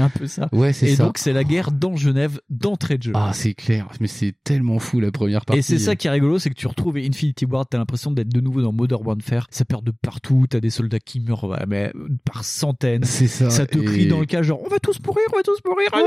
un peu ça Ouais, c'est et ça. donc c'est la guerre dans Genève d'entrée de jeu Ah, c'est clair. Mais c'est tellement fou la première partie. et c'est ça qui est rigolo, c'est que tu retrouves Infinity Ward, t'as l'impression d'être de nouveau dans Modern Warfare, ça perd de partout, t'as des soldats qui meurent mais, euh, par centaines, C'est ça. ça te et- crie dans le cas genre on va tous mourir, on va tous mourir, Oh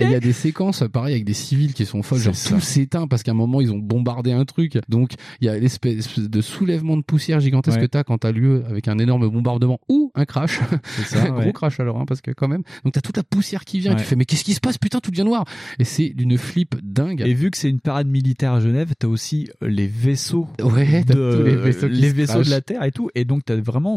Et il y a des séquences, pareil, avec des civils qui sont folles, genre ça. tout s'éteint parce qu'à un moment ils ont bombardé un truc. Donc il y a l'espèce de soulèvement de poussière gigantesque Ouais. que t'as quand t'as lieu avec un énorme bombardement ou un crash. C'est ça, un ouais. gros crash alors, hein, parce que quand même. Donc t'as toute la poussière qui vient et tu fais mais qu'est-ce qui se passe Putain, tout devient noir. Et c'est d'une flip dingue. Et vu que c'est une parade militaire à Genève, t'as aussi euh, les vaisseaux, Ouais, de, les vaisseaux, les de la Terre et tout, et donc t'as vraiment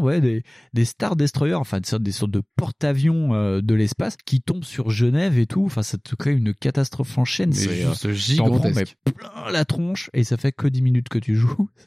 ouais des, des Star Destroyers, enfin des sortes, de porte-avions euh, de l'espace qui tombent sur Genève et tout. Enfin, ça te crée une catastrophe en chaîne. C'est juste euh, t'en prends, gigantesque. mais plein la tronche et ça fait que 10 minutes que tu joues.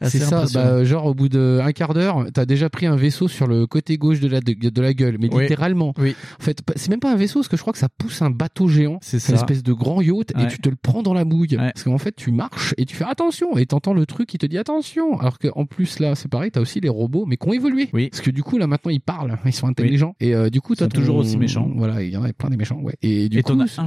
C'est ça, bah, genre au bout d'un quart d'heure, t'as déjà pris un vaisseau sur le côté gauche de la, de, de la gueule, mais Oui. littéralement. Oui. En fait, pas- c'est même pas un vaisseau, parce que je crois que ça pousse un bateau géant. C'est une ça. espèce de grand yacht, et tu te le prends dans la mouille. Parce qu'en fait, tu marches et tu fais attention, et t'entends le truc qui te dit attention. Alors qu'en plus, là, c'est pareil, t'as aussi les robots, mais qui ont évolué. Parce que du coup, là, maintenant, ils parlent, ils sont intelligents. Et euh, du coup, t'as toujours ton- aussi méchants. Voilà, il y en a plein des méchants, ouais. Et du Et coup, as un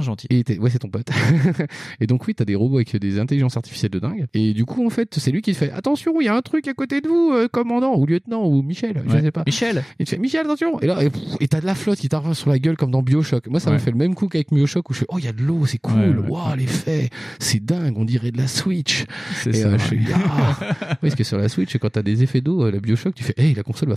gentil. et ouais, c'est ton pote. et donc oui, t'as des robots avec des intelligences artificielles de dingue. Et du coup, en fait, c'est lui qui te fait attention, il y a un truc à côté de vous, euh, commandant ou lieutenant ou Michel, je Ouais. sais pas. Michel. Et tu fais Michel, attention. Et là, et t'as de la flotte qui t'arrive sur la gueule comme dans Bioshock. Moi, ça Ouais. me fait le même coup qu'avec Bioshock où je fais oh, il y a de l'eau, c'est cool. Ouais, ouais. Waouh, l'effet, c'est dingue, on dirait de la Switch. C'est Et ça, euh, je fais ah. Oui, parce que sur la Switch, quand t'as des effets d'eau, euh, la Bioshock, tu fais hey, la console va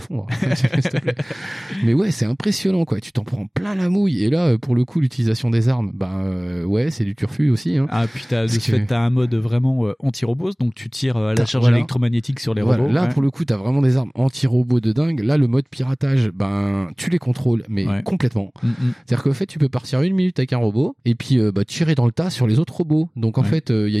fondre. S'il te plaît. Mais ouais, c'est impressionnant quoi. Tu t'en prends plein la mouille. Et là, euh, pour le coup, l'utilisation des armes, ben euh, ouais, c'est du turfu aussi. Hein. Ah, puis t'as de que- fait, t'as un mode vraiment euh, anti-robot, donc tu tires à la charge voilà. électromagnétique sur les Voilà, robots. là, Ouais. pour le coup, t'as vraiment des armes anti-robots de dingue. Là, le mode piratage, ben, tu les contrôles, mais Ouais. complètement. Mm, mm. C'est-à-dire qu'en fait, tu peux partir une minute avec un robot et puis euh, bah, tirer dans le tas sur les autres robots. Donc en Ouais. fait, euh, il y a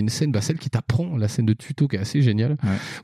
une scène, bah, celle qui t'apprend, la scène de tuto qui est assez géniale,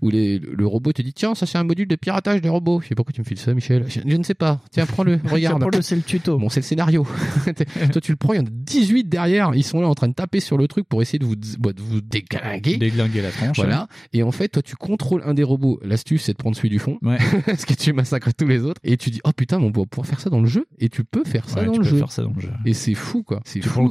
où les, le robot te dit tiens, ça c'est un module de piratage des robots. Je sais pourquoi tu me files ça, Michel. Je, je ne sais pas. Tiens, prends-le, regarde. Prends-le, c'est le tuto. Bon, c'est le scénario. Toi, tu le prends, il y en a 18 derrière. Ils sont là en train de taper sur le truc pour essayer de vous, bah, de vous déglinguer. Déglinguer la tranche. Voilà. Et en fait, toi, tu contrôles un des robots. L'astuce, c'est de prendre celui du fond. Parce que tu massacres tous les autres. Et tu dis, oh putain, on va pouvoir faire ça dans le jeu. Et tu peux faire ça Ouais, dans tu le peux jeu. faire ça dans le jeu. Et c'est fou, quoi. C'est Tu fou prends le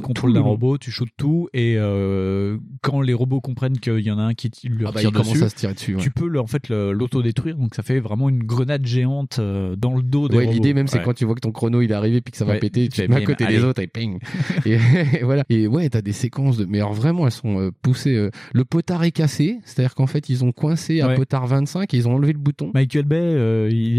contrôle d'un robot, tu shootes tout, et euh, quand les robots comprennent qu'il y en a un qui lui Ah bah, tire dessus, à se tirer dessus, ouais. tu peux le- en fait l'autodétruire, donc ça fait vraiment une grenade géante euh, dans le dos des Ouais, l'idée même, c'est quand tu vois que ton chrono il est arrivé puis que ça va péter, tu te mets à côté allez. des autres et ping. et, et voilà. Et ouais, t'as des séquences de, mais alors vraiment, elles sont euh, poussées. Le potard est cassé, c'est-à-dire qu'en fait, ils ont coincé à Ouais. potard 25 et ils ont enlevé le bouton. Michael Bay, euh, il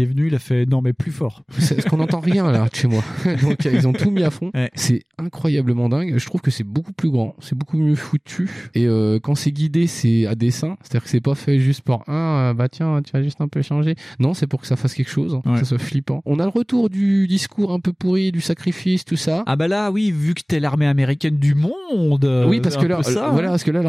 est venu, il a fait non mais plus fort. C'est parce qu'on n'entend rien là chez moi? Donc ils ont tout mis à fond. C'est incroyablement dingue. Je trouve que c'est beaucoup plus grand, c'est beaucoup mieux foutu. Et euh, quand c'est guidé, c'est à dessin. C'est-à-dire que c'est pas fait juste pour ah bah tiens tu vas juste un peu changer. Non, c'est pour que ça fasse quelque chose, que ça soit flippant. On a le retour du discours un peu pourri, du sacrifice, tout ça. Ah bah là, oui, vu que t'es l'armée américaine du monde. euh, oui, parce un que là, ça, euh, voilà, hein. parce que là, le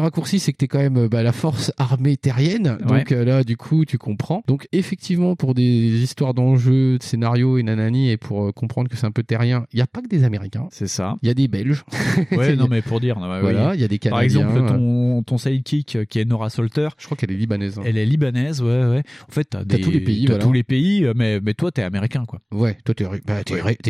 raccourci, c'est que t'es quand même euh, bah, la force armée terrienne. Donc là, du coup, tu comprends. Donc effectivement, pour des histoires d'enjeux, de scénarios et nanani, et pour euh, comprendre que c'est un peu terrien, il y a pas que des Américains. C'est ça. Il y a des Belges. Ouais, non, mais pour dire. ouais, Voilà, oui. il y a des Par Canadiens. exemple, ton, ton sidekick euh, qui est Nora Salter. Je crois qu'elle est libanaise. hein. Elle est libanaise, ouais, ouais. En fait, t'as tous les pays, t'as voilà. tous les pays, euh, mais, mais toi, t'es américain, quoi. Ouais, toi t'es bah, t'es Ouais.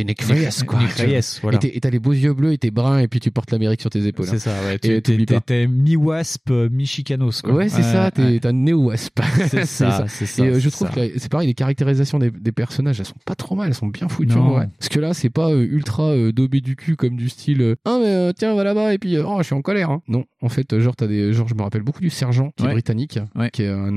Nick- Reyes, quoi. Reyes, vois. voilà. Et t'as les beaux yeux bleus et t'es brun et puis tu portes l'Amérique sur tes épaules. C'est ça, ouais. T'es- mi-wasp, euh, mi-chicanos, quoi. Ouais, c'est ça, t'es un néo-wasp. C'est ça, c'est ça, Et euh, je trouve que c'est pareil, les caractérisations des, personnages, sont pas trop mal, elles sont bien foutues. En vrai. Parce que là, c'est pas euh, ultra euh, daubé du cul comme du style euh, Ah, mais euh, tiens, va là-bas, et puis oh, je suis en colère. hein. Non, en fait, genre, t'as des. Genre, je me rappelle beaucoup du sergent qui Ouais. est britannique, qui est un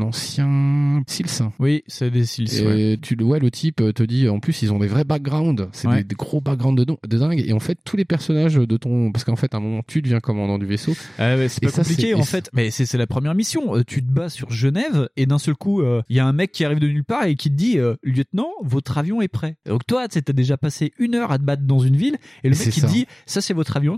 ancien SEALs. Oui, c'est des Seals, Et ouais. tu le ouais, le type te dit, en plus, ils ont des vrais backgrounds. C'est des, des gros backgrounds de, dingue. Et en fait, tous les personnages de ton. Parce qu'en fait, à un moment, tu deviens commandant du vaisseau. Ah c'est pas ça, compliqué en fait, mais c'est la première mission. Tu te bats sur Genève et d'un seul coup, il y a un mec qui arrive de nulle part et qui te dit lieutenant, votre avion est prêt. Donc toi, tu t'as déjà passé une heure à te battre dans une ville et le mec qui te dit ça c'est votre avion.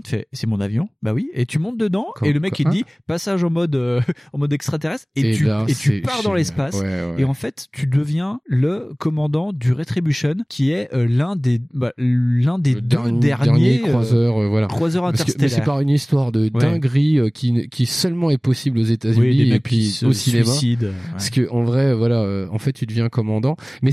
Tu fais c'est mon avion. Bah oui. Et tu montes dedans Comme- et le mec il te hein dit passage en mode euh, en mode extraterrestre et, Et tu là, et tu pars dans l'espace Ouais, ouais. et en fait tu deviens le commandant du Retribution qui est euh, l'un des bah, l'un des deux dernier, derniers, dernier euh, croiseur, euh, voilà. croiseurs interstellaires. c'est par une histoire de dinguerie qui, qui seulement est possible aux Oui, États-Unis des et puis qui au cinéma. suicident, ouais. Parce que en vrai, voilà, en fait, tu deviens commandant. Mais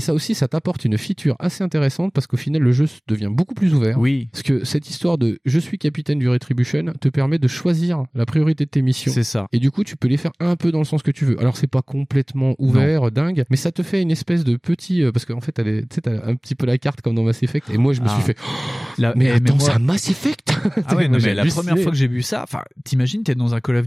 ça aussi, ça t'apporte une feature assez intéressante parce qu'au final, le jeu devient beaucoup plus ouvert. Oui. Parce que cette histoire de je suis capitaine du Retribution te permet de choisir la priorité de tes missions. C'est ça. Et du coup, tu peux les faire un peu dans le sens que tu veux. Alors, c'est pas complètement ouvert, dingue, mais ça te fait une espèce de petit. euh, parce qu'en fait, tu sais, t'as un petit peu la carte comme dans Mass Effect. Et moi, je me Ah. suis fait. La- mais mais attends, moi- c'est un Mass Effect Ah ouais, non, mais la halluciné. première fois que j'ai vu ça, enfin, t'imagines, t'es dans un Call of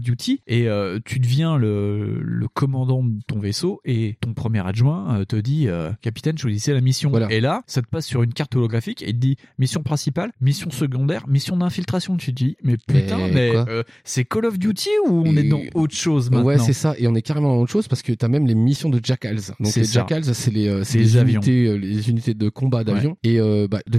Duty et euh, tu deviens le, le commandant de ton vaisseau et ton premier adjoint euh, te dit, euh, capitaine, choisissez la mission. Et là, ça te passe sur une carte holographique et il te dit mission principale, mission secondaire, mission d'infiltration. Tu te dis, mais putain, Mais euh, c'est Call of Duty ou on est dans autre chose maintenant Ouais, c'est ça. Et on est carrément dans autre chose parce que t'as même les missions de Jackals. Donc les ça. Jackals, c'est les, euh, Les les, unités, euh, les unités de combat d'avion. Et euh, bah, de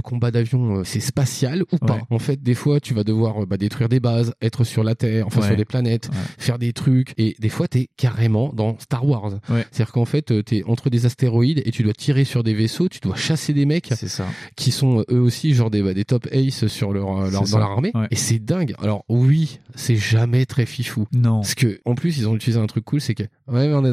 combat d'avion, euh, c'est spatial ou pas. Ouais. En fait, des fois, tu vas devoir bah, détruire des bases, être sur la Terre, enfin Ouais. sur des planètes, faire des trucs. Et des fois, t'es carrément dans Star Wars. Ouais. C'est-à-dire qu'en fait, euh, t'es entre des astéroïdes et tu dois tirer sur des vaisseaux. Tu dois chasser des mecs ça. qui sont euh, eux aussi genre des, bah, des top ace sur leur, euh, leur- dans ça. leur armée Ouais. et c'est dingue. Alors oui c'est jamais très fifou. Non. parce que en plus ils ont utilisé un truc cool c'est que ouais mais on est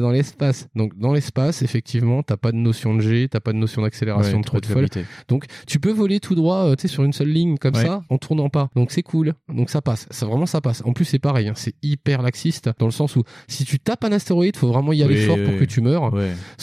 dans l'espace. Donc dans l'espace effectivement t'as pas de notion de G t'as pas de notion d'accélération Ouais, de trop de folle. donc tu peux voler tout droit euh, tu sais sur une seule ligne comme Ouais. ça en tournant pas. Donc c'est cool. Donc ça passe. Ça vraiment ça passe. En plus c'est pareil hein, c'est hyper laxiste dans le sens où si tu tapes un astéroïde faut vraiment y aller Oui, fort pour que tu meurs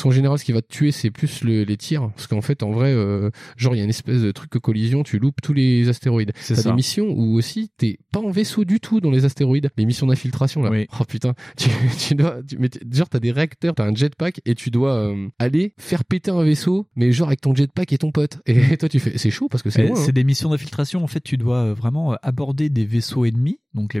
qu'en général, ce qui va te tuer, c'est plus le- les tirs. Parce qu'en fait, en vrai, euh, genre, il y a une espèce de truc de collision, tu loupes tous les astéroïdes. C'est ça. des missions où aussi, t'es pas en vaisseau du tout dans les astéroïdes. Les missions d'infiltration, là. Oui. Oh putain. Tu, tu dois, tu- mais genre, t'as des réacteurs, t'as un jetpack et tu dois euh, aller faire péter un vaisseau, mais genre avec ton jetpack et ton pote. Et toi, tu fais, c'est chaud parce que c'est loin. C'est hein. des missions d'infiltration. En fait, tu dois euh, vraiment aborder des vaisseaux ennemis, donc les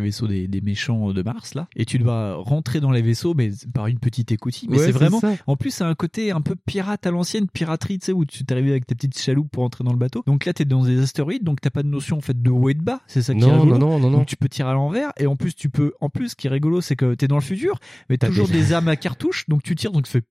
vaisseaux des, des méchants de Mars là, et tu dois rentrer dans les vaisseaux, mais par une petite écoutille. Mais Ouais, c'est c'est vraiment. ça. En plus, c'est un côté un peu pirate à l'ancienne, piraterie, tu sais, où tu t'arrives avec ta petite chaloupe pour entrer dans le bateau. Donc là, t'es dans des astéroïdes, donc t'as pas de notion en fait de haut et de bas. C'est ça qui est Non, rigolo. non, non, non, non. Donc tu peux tirer à l'envers, et en plus tu peux. En plus, ce qui est rigolo, c'est que t'es dans le futur, mais t'as toujours des- des armes à cartouche, donc tu tires, donc tu fais.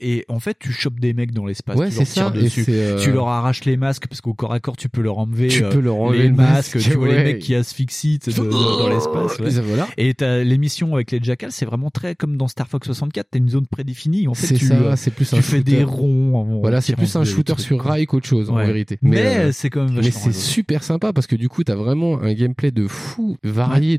Et en fait, tu chopes des mecs dans l'espace. Ouais, tu leur c'est ça, dessus. c'est, euh, Tu leur arraches les masques parce qu'au corps à corps, tu peux leur enlever. Tu euh, peux leur enlever les le masques. masque, tu vois ouais. les mecs qui asphyxient de- de- dans l'espace. ouais. Et voilà. Et t'as l'émission avec les jackals, c'est vraiment très comme dans Star Fox 64. T'as une zone prédéfinie. En fait, C'est tu, ça, euh, c'est plus tu un fais shooter. des ronds. en- Voilà, c'est plus un shooter trucs. sur rail qu'autre chose en vérité. Mais, c'est quand même mais c'est super sympa parce que du coup t'as vraiment un gameplay de fou, varié,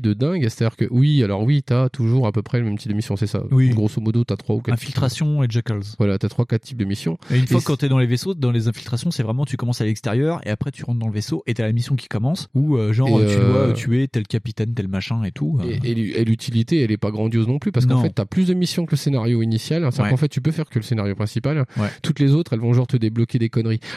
de dingue. C'est-à-dire que oui, alors oui, t'as toujours à peu près le même type de mission, c'est ça. Oui. Grosso modo, t'as trois ou quatre. Infiltration et jackals. Voilà, t'as trois quatre types de missions. Et une fois Et quand t'es dans les vaisseaux, dans les infiltrations, c'est vraiment tu commences à l'extérieur et après tu rentres dans le vaisseau et t'as la mission qui commence où euh, genre Et, tu euh, dois tuer tel capitaine, tel machin et tout. euh. Et, et l'u- et l'utilité, elle est pas grandiose non plus parce qu'en fait, t'as plus de missions que le scénario initial. C'est-à-dire Ouais. qu'en fait, tu peux faire que le scénario principal. Ouais. Toutes les autres, elles vont genre te débloquer des conneries.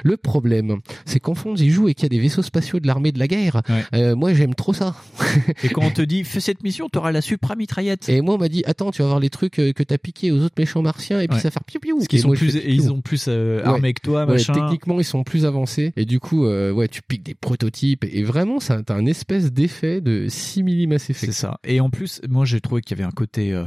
Le problème, c'est qu'en fond, j'y joue et qu'il y a des vaisseaux spatiaux de l'armée de la guerre. Euh, moi, j'aime trop ça. Et quand on te dit fais cette mission, t'auras la supra mitraillette. Et moi, on m'a dit, attends, tu vas voir les trucs que t'as piqué aux autres méchants martiens et puis ça va faire piou piou. Parce qu'ils sont moi, plus, et ils ont plus euh, Ouais. armés que toi, Ouais, machin. techniquement, ils sont plus avancés et du coup, euh, ouais, tu piques des prototypes et vraiment, ça, t'as un espèce d'effet de simili Mass Effect. C'est ça. Et en plus, moi j'ai trouvé qu'il y avait un côté euh,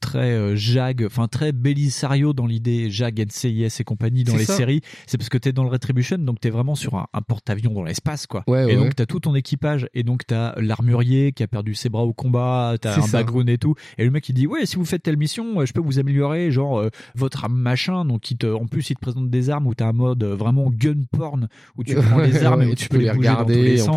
très euh, Jag, enfin très Belisario dans l'idée, Jag, NCIS et compagnie dans les ça. séries. C'est parce que t'es dans le Retribution, donc t'es vraiment sur un, un porte-avions dans l'espace, quoi. Ouais, et donc t'as tout ton équipage, et donc t'as l'armurier qui a perdu ses bras au combat, t'as un background et tout. Et le mec il dit ouais, si vous faites telle mission, je peux vous améliorer, genre votre machin. Donc il te, en plus il te présente des armes où t'as un mode vraiment gun porn où tu prends les armes Ouais, et tu peux les bouger dans tous regarder. en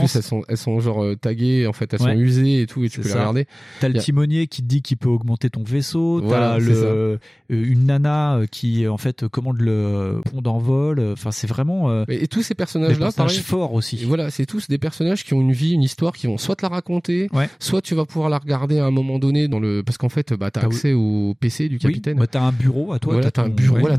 plus, elles sont, elles sont genre euh, taguées. En fait, elles Ouais. sont usées et tout, et tu peux les regarder. T'as le timonier qui te dit qu'il peut augmenter ton vaisseau. T'as le, euh, une nana euh, qui en fait commande le pont d'envol. Enfin, c'est vraiment. euh, Et, et tous ces personnages-là, personnages forts aussi. Et voilà, c'est tous des personnages qui ont une vie, une histoire, qui vont soit te la raconter, Ouais. soit tu vas pouvoir la regarder à un moment donné dans le, parce qu'en fait, bah, t'as T'as- accès au PC du Oui, capitaine. bah, t'as un bureau à toi. voilà, t'as un bureau. Voilà,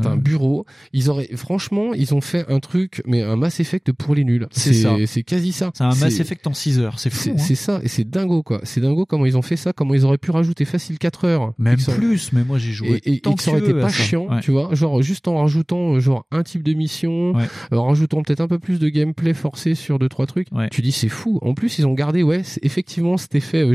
t'as un ouais. bureau. Ils auraient, franchement, ils ont fait un truc, mais un Mass Effect pour les nuls. C'est ça. C'est quasi ça. C'est un Mass Effect en 6 heures. C'est fou. C'est hein. c'est ça, et c'est dingo quoi. C'est dingo comment ils ont fait ça, comment ils auraient pu rajouter facile 4 heures. Même ça- plus. Mais moi j'ai joué. Et, et, tant et que ça aurait été pas chiant, Ouais. tu vois, genre juste en rajoutant euh, genre un type de mission, Ouais. euh, en rajoutant peut-être un peu plus de gameplay forcé sur deux trois trucs. Ouais. Tu dis c'est fou. En plus ils ont gardé ouais effectivement cet effet euh,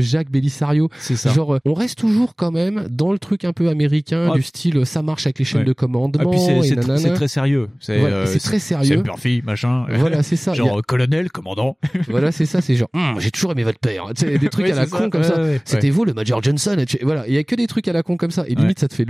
Jacques Bellisario. C'est ça. Genre on reste toujours quand même dans le truc un peu américain Ah. du style ça marche avec les chaînes de Ah, puis c'est c'est tr- c'est très sérieux. C'est Voilà, euh, c'est très sérieux. C'est Murphy, machin. Voilà, c'est ça. A- Genre euh, colonel, commandant. Voilà, c'est ça, c'est genre, Hum, j'ai toujours aimé votre père. Sais, des trucs Ouais, à la c'est ça. con comme Ouais, ça. ouais, C'était vous, le Major Johnson. Voilà, il y a que des trucs à la con comme ça. Et limite, ça te fait.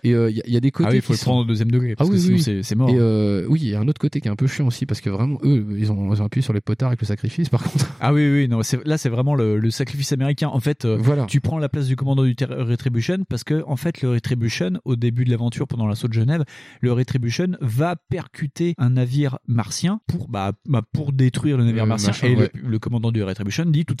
Et euh, il y, a- il y a des côtés. Ah oui, il faut le prendre au deuxième degré. Ah que oui, sinon oui. c'est c'est mort. Et euh, oui, il y a un autre côté qui est un peu chiant aussi parce que vraiment, eux, ils ont, ils ont appuyé sur les potards avec le sacrifice. Par contre, Ah oui, oui, non, c'est- là c'est vraiment le, le sacrifice américain. En fait, Voilà. tu prends la place du commandant du Retribution parce que en fait le Retribution, au début de l'aventure pendant l'assaut de Genève, le Retribution va percuter un navire martien pour bah, bah, pour détruire le navire Euh, martien. machin, et le- ouais. le, commandant du Retribution dit de toute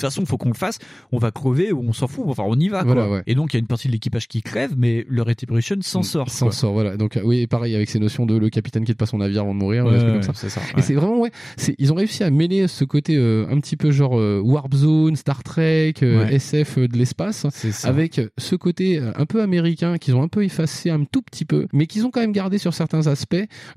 façon, faut qu'on le fasse. On va crever ou on s'en fout. Enfin, on y va. Voilà, quoi. ouais. Et donc il y a une partie de l'équipage qui crève, mais le Retribution s'en sort. S'en sort, voilà. Donc, euh, oui, pareil, avec ces notions de le capitaine qui pas son navire avant de mourir, Ouais, comme ça. Et c'est vraiment, ouais, ils ont réussi à mêler ce côté euh, un petit peu genre euh, Warp Zone, Star Trek. SF de l'espace, ça. avec ce côté un peu américain qu'ils ont un peu effacé un tout petit peu, mais qu'ils ont quand même gardé sur certains aspects,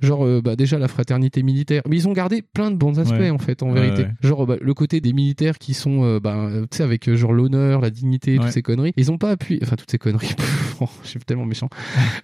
genre euh, bah, déjà la fraternité militaire. Mais ils ont gardé plein de bons aspects Ouais. en fait, en vérité. ouais. Genre bah, le côté des militaires qui sont, euh, bah, tu sais, avec euh, genre l'honneur, la dignité, toutes ces conneries. Ils ont pas appuyé, enfin toutes ces conneries. je suis tellement méchant.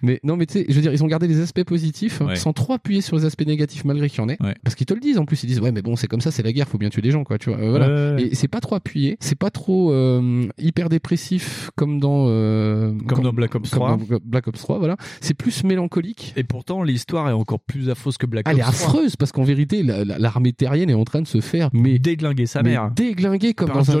mais non, mais tu sais, je veux dire, ils ont gardé les aspects positifs Ouais. sans trop appuyer sur les aspects négatifs malgré qu'il y en ait. Ouais. Parce qu'ils te le disent en plus, ils disent ouais, mais bon, c'est comme ça, c'est la guerre, faut bien tuer des gens, quoi. Tu vois. euh, voilà. Et c'est pas trop appuyé, c'est pas trop euh, hyper dépressif comme dans euh, Comme dans Black Ops comme 3. dans Black Ops 3, voilà. C'est plus mélancolique. Et pourtant, l'histoire est encore plus affreuse que Black Elle est Ops 3. affreuse parce qu'en vérité, la- la- l'armée terrienne est en train de se faire mais Déglinguer sa mère. déglinguer comme Par dans Jon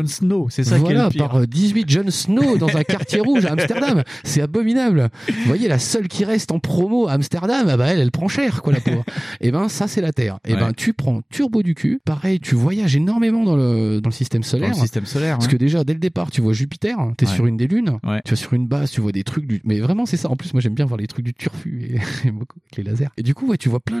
un Snow, c'est ça qui est voilà, le pire. par euh, 18 Jon Snow dans un quartier rouge à Amsterdam. C'est abominable. Vous voyez, la seule qui reste en promo à Amsterdam, ah bah elle, elle prend cher, quoi, la pauvre. Et ben, ça, c'est la Terre. Et Ouais. ben, tu prends turbo du cul. Pareil, tu voyages énormément dans le, dans le système solaire. Dans le système solaire, Parce ouais. que déjà, dès le départ, tu vois Jupiter, t'es Ouais. sur une des lunes, tu vas sur une base, tu vois des trucs du, mais vraiment, c'est ça. En plus, moi, j'aime bien voir les trucs du turfu et j'aime beaucoup avec les lasers. Et du coup, ouais, tu vois plein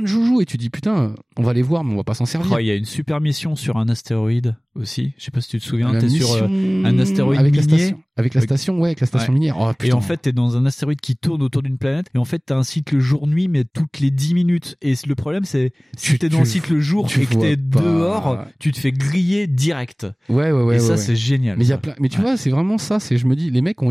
de joujoux et tu dis, putain, on va les voir, mais on va pas s'en servir. Oh, il y a une super mission sur un astéroïde aussi. Je sais pas si tu te souviens. La T'es sur euh, un astéroïde avec la minier. station, avec la station, ouais, avec la station Ouais. minière. Oh, et en fait, t'es dans un astéroïde qui tourne autour d'une planète. Et en fait, t'as un cycle jour-nuit, mais toutes les 10 minutes. Et le problème, c'est si Tu- t'es dans le cycle jour et que t'es dehors, tu te fais griller direct. Ouais, ouais, ouais. Et ouais, ça, ouais. c'est génial. Mais y a plein. Mais tu vois, c'est vraiment ça. C'est, je me dis, les mecs ont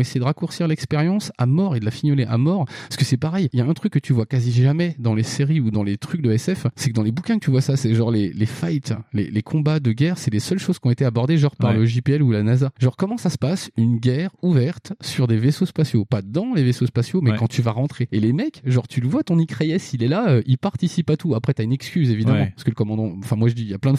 essayé de raccourcir l'expérience à mort et de la fignoler à mort. Parce que c'est pareil. Il y a un truc que tu vois quasi jamais dans les séries ou dans les trucs de SF, c'est que dans les bouquins que tu vois ça, c'est genre les, les fights, les, les combats de guerre, c'est les seules choses qui ont été abordées genre par le JPL ou la NASA. Genre comment ça se passe une guerre ouverte sur des vaisseaux spatiaux, pas dans les vaisseaux spatiaux, mais Ouais. quand tu vas rentrer. Et les mecs, genre tu le vois, ton Icrayes, il est là, euh, il participe à tout. Après, t'as une excuse évidemment, Ouais. parce que le commandant. Enfin, moi je dis, il y a plein de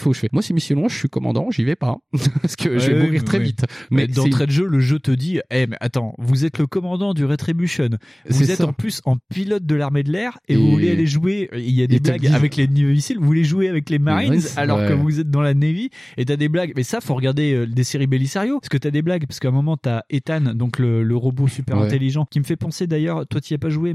faux. Je fais, moi c'est mission longue, je suis commandant, j'y vais pas, parce que je vais mourir très vite. Mais, c'est- d'entrée de jeu, le jeu te dit Eh, mais attends, vous êtes le commandant du Retribution. Vous êtes ça. en plus en pilote de l'armée de l'air et, Et- vous voulez aller jouer. Il y a des blagues avec les missiles. Vous voulez jouer avec les Marines alors que vous êtes dans la Navy et t'as des blagues. Mais ça, faut regarder euh, des séries Bellisario parce que t'as des blagues. Parce qu'à un moment, t'as Ethan, donc le, le robot super Ouais. Qui me fait penser d'ailleurs. Toi, t'y as pas joué,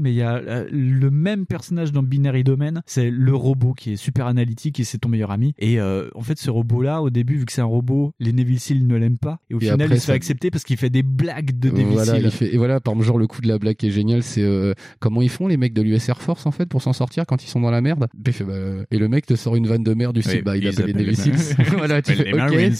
mais il y a euh, le même personnage dans Binary Domain. C'est le robot qui est super analytique et c'est ton meilleur ami. Et euh, en fait, ce robot-là, au début, vu que c'est un robot, les Navy Seals ne l'aiment pas. Et au Et final, après, il se fait ça- accepter parce qu'il fait des blagues de Navy voilà, Seals. il fait, et voilà, par exemple, genre le coup de la blague qui est génial, c'est euh, comment ils font les mecs de l'US Air Force en fait pour s'en sortir quand ils sont dans la merde? Fait, bah, et le mec te sort une vanne de merde du style, Oui, bah il appelle les Navy les- Seals. voilà, tu fais, les ok. Marines.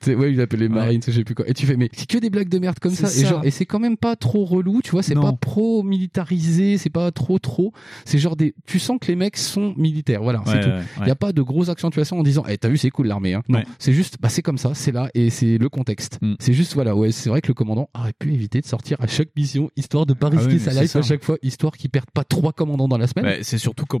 Ouais, il appelle les Marines, je sais plus quoi. Et tu fais, mais c'est que des blagues de merde comme ça. Et, genre, et c'est quand même pas trop relou, tu vois, c'est pas pro militarisé, c'est pas trop trop. C'est genre des, tu sens que les mecs sont militaires, voilà, c'est tout. Il ouais. y a pas de grosse accentuation en disant, eh, t'as vu, c'est cool l'armée, hein. Non, c'est juste, bah c'est comme ça, c'est là et c'est le contexte. Mm. C'est juste, voilà, ouais, c'est vrai que le commandant aurait pu éviter de sortir à chaque mission, histoire de pas Ah risquer oui, sa life à chaque fois, histoire qu'il perde pas trois commandants dans la semaine. C'est surtout qu'en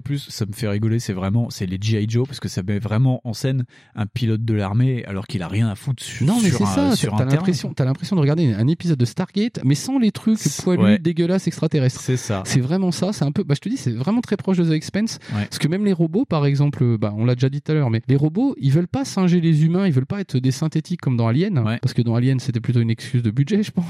plus, ça me fait rigoler, c'est vraiment, c'est les G.I. Joe, parce que ça met vraiment en scène un pilote de l'armée, alors qu'il a rien à foutre sur, Non, mais sur c'est un, ça. sur T'as l'impression, t'as l'impression de regarder un épisode de Stargate, mais sans les trucs poilus, ouais. dégueulasses, extraterrestres. C'est ça. C'est vraiment ça. C'est un peu, bah, je te dis, c'est vraiment très proche de The Expense. Ouais. Parce que même les robots, par exemple, bah, on l'a déjà dit tout à l'heure, mais les robots, ils veulent pas singer les humains, ils veulent pas être des synthétiques comme dans Alien. Ouais. Parce que dans Alien, c'était plutôt une excuse de budget, je pense.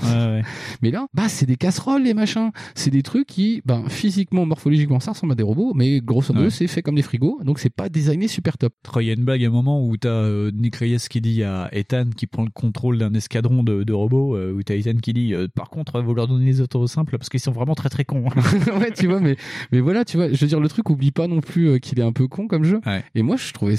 Mais là, bah, c'est des casseroles, les machins. C'est des trucs qui, bah, physiquement, morphologiquement, ça ressemble à des robots, mais grosso modo, c'est fait comme des frigos, donc c'est pas designé super top. Il y a une blague à un moment où t'as euh, Nick Reyes qui dit à Ethan qui prend le contrôle d'un escadron de, de robots, euh, où t'as Ethan qui dit euh, par contre, vous leur donnez les autos simples parce qu'ils sont vraiment très très cons. ouais, tu vois, mais, mais voilà, tu vois, je veux dire, le truc, oublie pas non plus euh, qu'il est un peu con comme jeu. Ouais. Et moi, je trouvais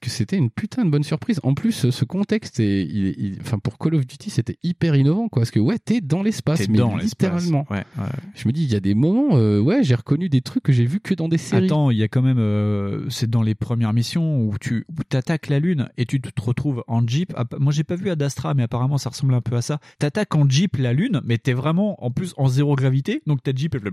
que c'était une putain de bonne surprise. En plus, ce contexte, est, il, est- il- enfin, pour Call of Duty, c'était hyper innovant, quoi. Parce que, ouais, t'es dans l'espace, mais dans littéralement. Ouais, ouais. Je me dis, il y a des moments, euh, ouais, j'ai reconnu des trucs que j'ai vus que dans des séries. Attends, il y a quand même, euh, c'est dans les premières missions où tu où t'attaques la lune et tu te retrouves en jeep. Ah, Moi, j'ai pas vu Ad Astra, mais apparemment, ça ressemble un peu à ça. T'attaques en jeep la lune, mais t'es vraiment en plus en zéro gravité, donc ta jeep. Elle...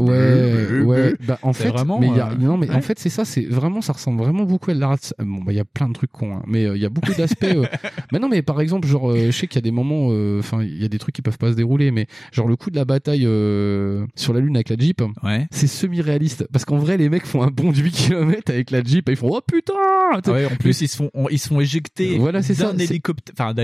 Ouais, ouais. Bah, en fait, vraiment, mais il y a, euh, non, mais en ouais. fait, c'est ça, c'est vraiment, ça ressemble vraiment beaucoup à de la race. Bon, bah, il y a plein de trucs cons, hein, mais euh, il y a beaucoup d'aspects. euh, mais non, mais par exemple, genre, euh, je sais qu'il y a des moments, euh, enfin, il y a des trucs qui peuvent pas se dérouler, mais genre le coup de la bataille euh, sur la lune avec la Jeep, Ouais. c'est semi-réaliste. Parce qu'en vrai, les mecs font un bond de 8 km avec la Jeep et ils font, oh putain! Ah ouais, en plus, ils se font, on- ils se font éjecter Voilà, d'un hélicoptère, enfin d'un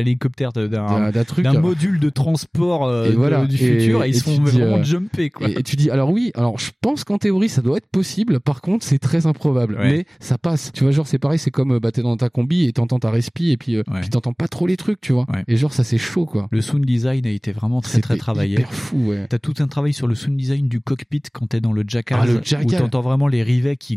hélicoptère, d'un euh, module de transport euh, Et voilà. du Et- futur, et, ils se font vraiment euh, jumper quoi. Et, et tu dis, alors oui, alors je pense qu'en théorie ça doit être possible, par contre c'est très improbable, Ouais. mais ça passe. Tu vois, genre c'est pareil, c'est comme euh, bah, t'es dans ta combi et t'entends ta respi et puis, euh, Ouais. puis t'entends pas trop les trucs, tu vois. Ouais. Et genre ça c'est chaud quoi. Le sound design a été vraiment très très travaillé. hyper fou, ouais. T'as tout un travail sur le sound design du cockpit quand t'es dans le jackal, Ah, le où jackal. t'entends vraiment les rivets qui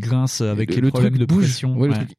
grincent avec le, les le problèmes truc de bouge. pression. Ouais, le truc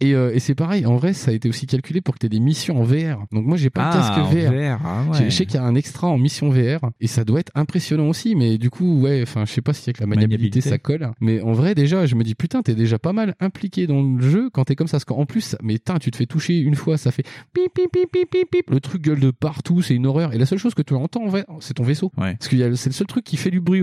et, euh, et c'est pareil, en vrai ça a été aussi calculé pour que t'aies des missions en VR. Donc moi j'ai pas Ah, le en casque VR. VR, ah Je sais qu'il y a un extra en mission VR et ça doit être impressionnant aussi, mais du coup, ouais, enfin, je sais pas si avec la maniabilité, Maniabilité. ça colle. Mais en vrai, déjà, je me dis, putain, t'es déjà pas mal impliqué dans le jeu quand t'es comme ça. Parce qu'en plus, mais putain, tu te fais toucher une fois, ça fait pip, pip, pip, pip, pip, pip. Le truc gueule de partout, c'est une horreur. Et la seule chose que tu entends, en vrai, c'est ton vaisseau. Parce que c'est le seul truc qui fait du bruit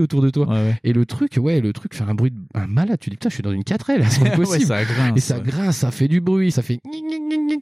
autour de toi. Et le truc, ouais, le truc fait un bruit de un malade. Tu dis, putain, je suis dans une 4L, c'est pas Ouais, possible. ça grince, Et ça grince, ça fait du bruit, ça fait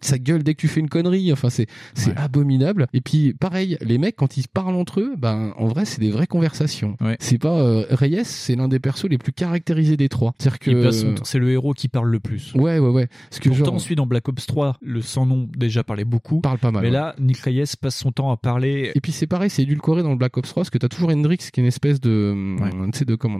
ça gueule dès que tu fais une connerie. Enfin, c'est c'est abominable. Et puis, pareil, les mecs quand ils parlent entre eux, ben en vrai, c'est des vraies conversations. C'est pas euh, Reyes, c'est l'un des persos les plus caractérisés des trois. Que C'est le héros qui parle le plus. Ouais, ouais, ouais. Parce que Pourtant, genre- celui dans Black Ops 3, le sans nom déjà parlait beaucoup. Parle pas mal. Mais ouais. là, Nick Reyes passe son temps à parler. Et puis c'est pareil, c'est édulcoré dans le Black Ops 3 parce que t'as toujours Hendrix qui est une espèce de, tu sais, de comment,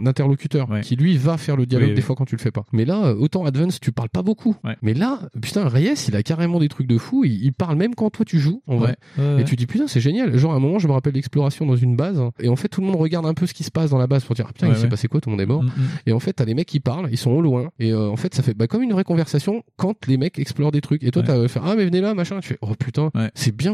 d'interlocuteur qui lui va faire le dialogue Oui, des oui. fois quand tu le fais pas. Mais là, euh, autant Advance, tu parles pas beaucoup. Mais là, putain, Reyes, il a carrément des trucs de fou. Il, il parle même quand toi tu joues, en vrai. Ouais, ouais, et ouais. tu dis putain, c'est génial. Genre à un moment, je me rappelle l'exploration dans une base et en fait tout le monde regarde un peu ce qui se passe dans la base pour dire ah, putain, Ouais, il s'est ouais. passé quoi, tout le monde est mort. Et en fait, t'as les mecs qui parlent, ils sont au loin et euh, en fait, ça fait bah, comme une vraie conversation quand les mecs explorent des trucs. Et toi, t'as euh, fait ah mais venez là, machin. Tu fais oh putain, c'est bien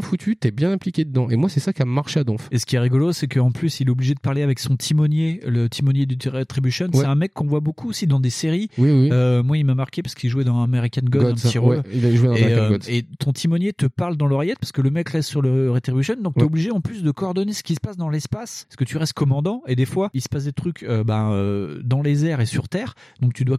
foutu, t'es bien impliqué dedans. Et moi, c'est ça qui a marché à Donf. Et ce qui est rigolo, c'est qu'en plus, il est obligé de parler avec son timonier, le timonier du Retribution. C'est Ouais. un mec qu'on voit beaucoup aussi dans des séries. Oui, oui. Euh, moi, il m'a marqué parce qu'il jouait dans American God, Gods, un petit ouais, rôle. il a joué dans et, American Gods. et ton timonier te parle dans l'oreillette parce que le mec reste sur le Retribution. Donc, t'es Ouais. obligé en plus de coordonner ce qui se passe dans l'espace. Parce que tu restes commandant et des fois, il se passe des trucs euh, ben, euh, dans les airs et sur Terre. Donc, tu dois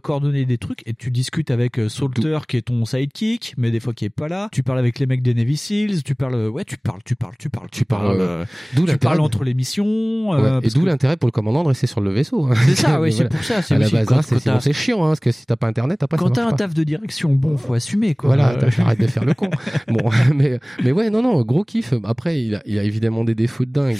coordonner des trucs et tu discutes avec euh, Salter qui est ton sidekick, mais des fois qui est pas là. Tu parles avec les mecs des Navy Seals. Tu parles, ouais, tu parles, tu parles, tu parles, tu parles. ouais. euh, D'où tu parles entre les missions. Ouais, euh, et d'où que- l'intérêt pour le commandant de rester sur le vaisseau. hein. C'est ça, Mais c'est pour ça, c'est À la aussi base, quand- hein, c'est quand t'as- chiant, hein, parce que si t'as pas internet, après Quand ça t'as un pas. taf de direction, bon, faut assumer quoi. Voilà, Euh, t'as- arrête de faire le con. Bon, mais, mais ouais, non, non, gros kiff. Après, il a, il a évidemment des défauts de dingue.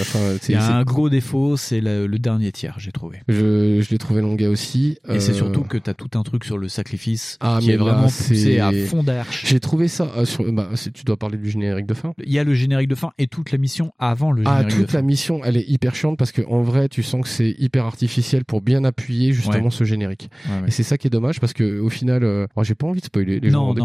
Enfin, c'est- un gros défaut, c'est le, le dernier tiers, j'ai trouvé. je, je l'ai trouvé longuet aussi. Et c'est Euh, surtout que t'as tout un truc sur le sacrifice Ah, qui mais est là, vraiment poussé à fond d'arche. J'ai trouvé ça euh, sur. Bah, tu dois parler du générique de fin. Il y a le générique de fin et toute la mission avant le Ah, générique de toute fin. la mission, elle est hyper chiante parce que en vrai, tu sens que c'est hyper artificiel pour bien appuyer justement Ouais. ce générique. Ouais, ouais. Et c'est ça qui est dommage parce que au final, euh, moi, j'ai pas envie de spoiler, les gens Non, vont non,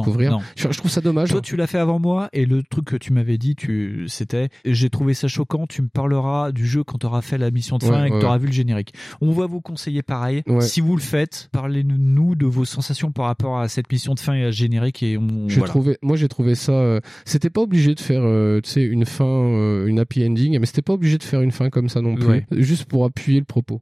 découvrir. non. Je, je trouve ça dommage. Toi, tu l'as fait avant moi et le truc que tu m'avais dit, tu, c'était, j'ai trouvé ça choquant. Tu me parleras du jeu quand tu auras fait la mission de fin Ouais, et que ouais, tu auras vu le générique. On va vous conseiller pareil. Ouais. Si vous le faites, parlez-nous de vos sensations par rapport à cette mission de fin et à ce générique et on. Voilà. trouvé, moi j'ai trouvé ça. euh, c'était pas obligé de faire, euh, une fin, euh, une happy ending, mais c'était pas obligé de faire une fin comme ça non plus, juste pour appuyer le propos.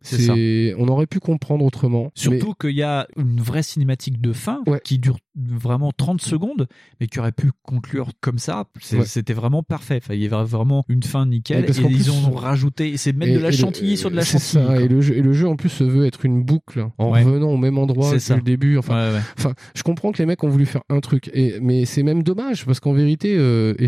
C'est ça. On aurait pu comprendre autrement. Surtout qu'il y a une vraie cinématique de fin qui dure vraiment 30 secondes, mais qui aurait pu conclure comme ça. Ouais. C'était vraiment parfait. Enfin, il y avait vraiment une fin nickel. Et ils plus- ont rajouté. C'est mettre Et- de la le- chantilly sur de la chantilly. ça, et le, jeu, et le jeu en plus se veut être une boucle en Ouais. revenant au même endroit depuis le début. Enfin, Ouais, ouais. enfin, je comprends que les mecs ont voulu faire un truc, et, mais c'est même dommage parce qu'en vérité, euh, et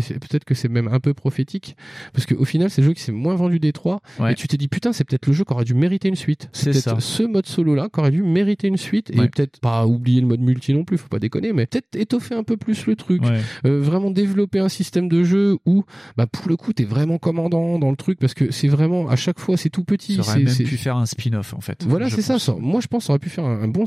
peut-être que c'est même un peu prophétique, parce qu'au final, c'est le jeu qui s'est moins vendu des trois. Et tu t'es dit putain, c'est peut-être le jeu qui aurait dû mériter une suite. C'est peut-être ça. ce mode solo là qui aurait dû mériter une suite, et peut-être pas oublier le mode multi non plus, faut pas déconner, mais peut-être étoffer un peu plus le truc, Ouais. Euh, vraiment développer un système de jeu où, bah pour le coup, t'es vraiment commandant dans le truc parce que c'est vraiment à chaque fois c'est tout petit. Ça aurait c'est- même pu faire un spin-off en fait. voilà, c'est ça. Moi, je pense qu'on aurait pu faire un, un bon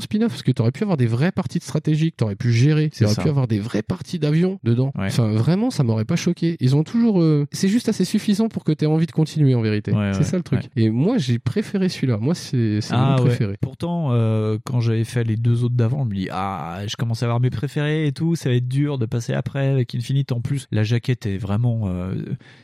spin-off parce que tu aurais pu avoir des vraies parties de stratégie que tu aurais pu gérer. C'est Tu aurais ça. pu avoir des vraies parties d'avion dedans. Ouais. Enfin, vraiment, ça m'aurait pas choqué. Ils ont toujours. euh, C'est juste assez suffisant pour que tu aies envie de continuer en vérité. Ouais, c'est ça le truc. Et moi, j'ai préféré celui-là. Moi, c'est Ah mon préféré. Pourtant, euh, quand j'avais fait les deux autres d'avant, je me dis ah, je commence à avoir mes préférés et tout, ça va être dur de passer après avec Infinite. En plus, la jaquette est vraiment, euh,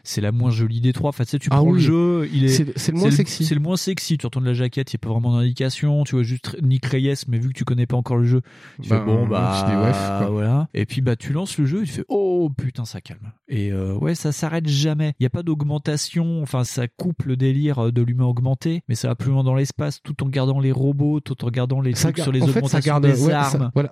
c'est la moins jolie des trois. Enfin, tu sais, tu Ah prends le jeu, il est, C'est- c'est le moins sexy. C'est le moins sexy. Tu retournes la jaquette, il n'y a pas vraiment d'indication. Tu vois juste Nick Reyes, mais vu que tu connais pas encore le jeu, tu fais bon bah ouais, quoi. voilà. Et puis bah tu lances le jeu, tu fais oh putain ça calme. Et euh, ouais, ça s'arrête jamais. Il y a pas d'augmentation. Enfin, ça coupe le délire euh, de l'humain augmenté, mais ça va plus loin dans l'espace, tout en gardant les robots, tout en gardant les Ça trucs sur les en fait, augmentations ça garde, des ouais, armes. ça, voilà,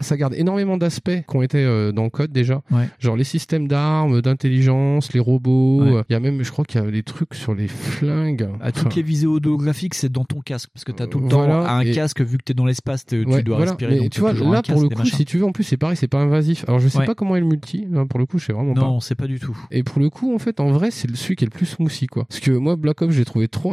ça garde énormément d'aspects qui ont été euh, dans le code déjà. Ouais. Genre les systèmes d'armes, d'intelligence, les robots. Ouais. euh, Il y a même, je crois qu'il y a des trucs sur les flingues. À toutes Enfin, les visées holographiques, c'est dans ton casque parce que t'as tout le temps Voilà, un et- casque vu que t'es dans l'espace, tu Ouais, dois voilà. respirer. Mais donc tu vois, là pour le coup, si tu veux, en plus c'est pareil, c'est pas invasif. Alors je sais pas comment est le multi, hein, pour le coup, je sais vraiment pas. Non, c'est pas du tout. Et pour le coup, en fait, en vrai, c'est celui qui est le plus smoothie, quoi. Parce que moi, Black Ops, j'ai trouvé trop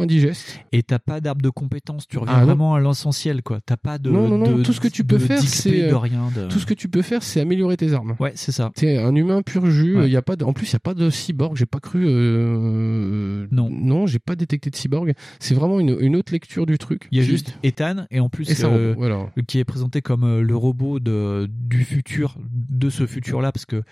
indigeste. Et t'as pas d'arbre de compétences, tu reviens Ah, non. vraiment à l'essentiel, quoi. T'as pas de. non, non, non, de- tout ce que tu peux faire, c'est. euh, Tout ce que tu tu peux faire, c'est améliorer tes armes. Ouais, c'est ça. C'est un humain pur jus. Ouais. Il y a pas de, en plus, il y a pas de cyborg. J'ai pas cru. euh, Non. Non, j'ai pas détecté de cyborg. C'est vraiment une, une autre lecture du truc. Il y a Qui- juste Ethan et en plus Et euh, robot, voilà. qui est présenté comme euh, le robot de, du futur, de ce futur-là, parce que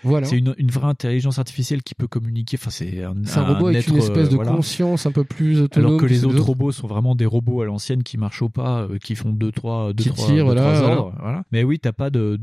Voilà. c'est une, une vraie intelligence artificielle qui peut communiquer. Enfin, c'est un, robot avec être, une espèce euh, de voilà. conscience un peu plus autonome. Alors que les autres robots sont vraiment des robots à l'ancienne qui marchent au pas, euh, qui font deux trois, deux, Qui trois, tirent, deux, voilà, trois ordres. Voilà. Mais oui, t'as pas de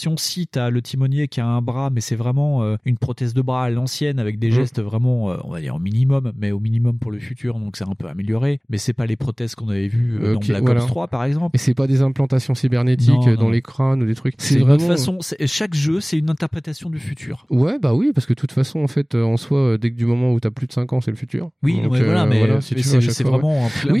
Si t'as le timonier qui a un bras, mais c'est vraiment euh, une prothèse de bras à l'ancienne avec des Mhm. gestes vraiment, euh, on va dire au minimum, mais au minimum pour le futur, donc c'est un peu amélioré. Mais c'est pas les prothèses qu'on avait vues euh, Ok, dans Black voilà. Ops 3 par exemple. Et c'est pas des implantations cybernétiques Non, euh, dans les crânes ou des trucs. C'est vraiment autre façon. Chaque jeu, c'est une interprétation du futur. Ouais, bah oui, parce que de toute façon, en fait, en soi, dès que du moment où t'as plus de 5 ans, c'est le futur. Oui, Donc, mais voilà, mais, si tu c'est ouais. vraiment Oui,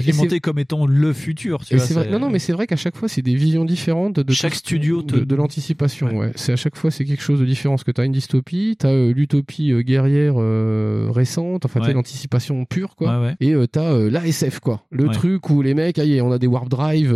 implémenté comme étant le futur. Tu vois, Non, non, mais c'est vrai qu'à chaque fois, c'est des visions différentes de Chaque studio de, de l'anticipation. Ouais. C'est à chaque fois, c'est quelque chose de différent. Parce que t'as une dystopie, t'as euh, l'utopie euh, guerrière euh, récente, enfin t'as Ouais. l'anticipation pure, quoi. Ouais. Et t'as euh, l'ASF, quoi. Le truc où les mecs, aïe, on a des warp drive.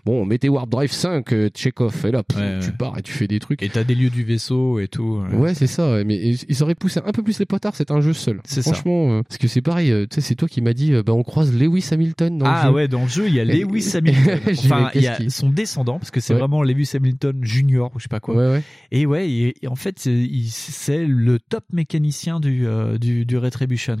bon, mettez warp drive 5, euh, Chekhov, et là, pff, tu pars et tu fais des trucs. Et t'as des lieux du vaisseau et tout. Ouais, c'est ça. Mais ils ils auraient poussé un peu plus les potards. C'est un jeu seul. C'est ça. Franchement, parce que c'est pareil. Tu sais, c'est toi qui m'as dit, bah, on croise Lewis Hamilton dans le ah jeu. ouais, dans le jeu, il y a Lewis Hamilton. Enfin, il y a son descendant, parce que c'est vraiment Lewis Hamilton Junior ou je sais pas quoi. Ouais, ouais. Et ouais, et, et en fait, c'est le top mécanicien du, euh, du, du Retribution. Oui,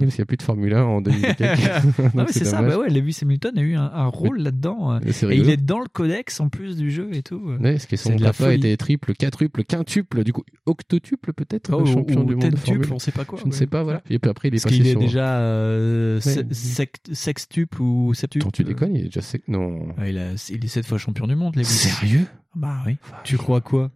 parce qu'il n'y a plus de Formule 1 en 2000 et quelques. non, Donc, mais c'est ça, bah ouais, Lewis Hamilton a eu un, un rôle là-dedans. euh, Et il est dans le codex en plus du jeu et tout. euh. Ouais, parce que son papa était triple, quadruple, quintuple, du coup octotuple peut-être, Oh, champion ou du monde de tentuple, on sait pas quoi, Je ne sais pas, voilà. Et puis après, il est Parce passé est sur. déjà euh, Ouais. sect- sextuple ou septuple. Attends, tu déconnes, il est déjà sec. Non. Ah, il, a, il est sept fois champion du monde, Lewis. Sérieux? Bah oui. Tu crois quoi?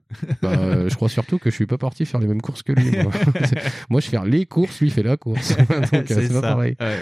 Bah, euh, je crois surtout que je suis pas parti faire les mêmes courses que lui. Moi, moi je fais les courses, lui il fait la course. Donc euh, c'est pas ça. pareil. Ouais, ouais.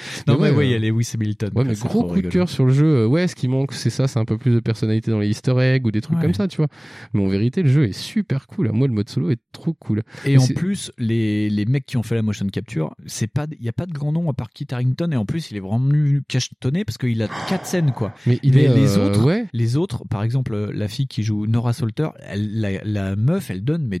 Non, mais ouais, oui, il y euh, a Lewis Hamilton. Ouais, mais C'est gros trop coup de cœur sur le jeu. Ouais, ce qui manque, c'est ça, c'est un peu plus de personnalité dans les Easter eggs ou des trucs Ouais. comme ça, tu vois. Mais en vérité, le jeu est super cool. Moi, le mode solo est trop cool. Et en c'est- plus, les, les mecs qui ont fait la motion capture, c'est pas, il y a pas de grand nom à part Kit Harington et en plus, il est vraiment cachetonné parce qu'il a quatre scènes quoi. Mais il est, les euh, autres, ouais. les autres, par exemple, la fille qui joue Nora Salter, elle, la, la meuf, elle donne mais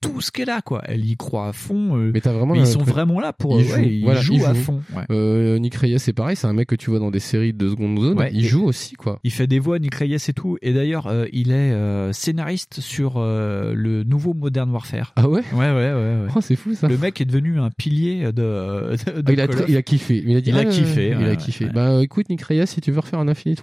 tout ce qu'elle a quoi. Elle y croit à fond. euh, Mais t'as vraiment. mais ils sont vraiment là pour, il ouais, joue, ils voilà, jouent à fond. ouais. Euh, Nick Reyes, c'est pareil, c'est un mec que tu vois dans des séries de seconde zone. Ouais, il joue aussi, quoi. Il fait des voix, Nick Reyes et tout. Et d'ailleurs, euh, il est scénariste sur le nouveau Modern Warfare. Ah ouais? Ouais, ouais, ouais. ouais. Oh, c'est fou ça. Le mec est devenu un pilier de. de, de Ah, il, a il kiffé. Il a, dit, Il a ah, kiffé, Il ouais, a ouais, kiffé. ouais. Bah écoute, Nick Reyes, si tu veux refaire un Infinite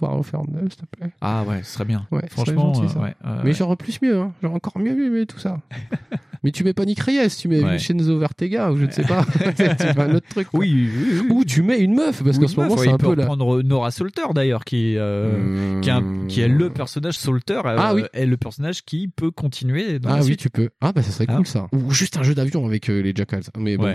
Warfare 2, s'il te plaît. Ah ouais, ce serait bien. Ouais, Franchement, gentil, ça. ouais, mais genre plus mieux, hein. encore mieux, mieux, mieux tout ça. mais tu mets pas Nick Reyes, tu mets Ouais. Vincenzo Vertega ou je ne sais pas. tu mets un autre truc. Oui, oui, oui. Ou tu mets une meuf parce qu'en ce moment c'est un peut peu la. reprendre Nora Salter d'ailleurs, qui, euh, qui, est un- qui est le personnage Salter, euh, Ah oui. est le personnage qui peut continuer dans Ah la oui, suite. tu peux. Ah bah ça serait Ah. cool ça. Ou juste un jeu d'avion avec euh, les Jackals. Mais bon Ouais.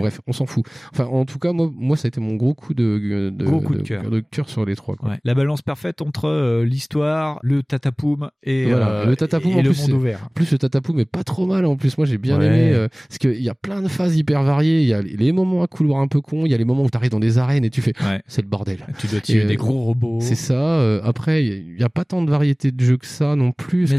bref, on s'en fout. Enfin en tout cas moi, moi ça a été mon gros coup de, de, Gros coup de cœur. de cœur sur les trois. Quoi. Ouais. La balance parfaite entre euh, l'histoire, le tatapoum et, Voilà, le tatapoum et en le plus, monde c'est- ouvert. Plus le tatapoum est pas trop mal en plus moi j'ai bien Ouais. aimé euh, parce qu'il y a plein de phases hyper variées il y a les moments à couloir un peu con il y a les moments où tu arrives dans des arènes et tu fais Ouais. c'est le bordel Tu dois tuer des euh, gros robots. c'est ça euh, après il y a pas tant de variété de jeux que ça non plus Mais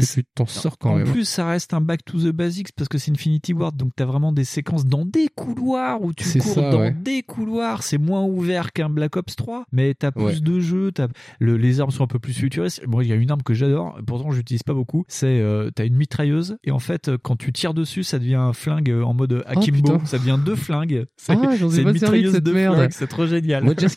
que tu t'en sors quand en même plus, ça reste un back to the basics parce que c'est Infinity Ward, donc t'as vraiment des séquences dans des couloirs où tu cours ça, dans ouais. des couloirs. C'est moins ouvert qu'un Black Ops 3, mais t'as plus Ouais. de jeux. T'as le, les armes sont un peu plus futuristes. Moi, il y a une arme que j'adore, pourtant j'utilise pas beaucoup. C'est euh, t'as une mitrailleuse et en fait, quand tu tires dessus, ça devient un flingue en mode akimbo. putain. ça devient deux flingues. C'est Ah, c'est une de cette de merde. flingues. C'est trop génial. Moi, déjà, ce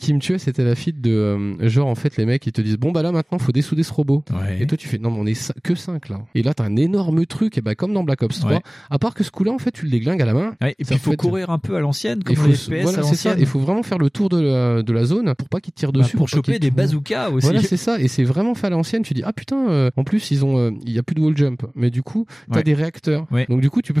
qui me tuait, c'était la feed de euh, genre, en fait, les mecs, ils te disent, bon, bah là, maintenant, faut dessouder ce robot. Ouais. Et toi, tu fais, non, mais on est que 5 là. Et là, t'as un énorme truc, et bah, comme dans Black Ops 3, Ouais. à part que ce coup-là, en fait, tu le déglingues à la main. Ouais, et puis il faut fait- courir un peu à l'ancienne, comme faut, les FPS voilà, à c'est ça. Il faut vraiment faire le tour de la, de la zone pour pas qu'ils tirent Bah, dessus. pour pas choper des bazookas aussi. Voilà, c'est ça. Et c'est vraiment fait à l'ancienne. Tu dis, ah putain, euh, en plus, ils ont, euh, il y a plus de wall jump. Mais du coup, t'as des réacteurs. Donc, du coup, tu peux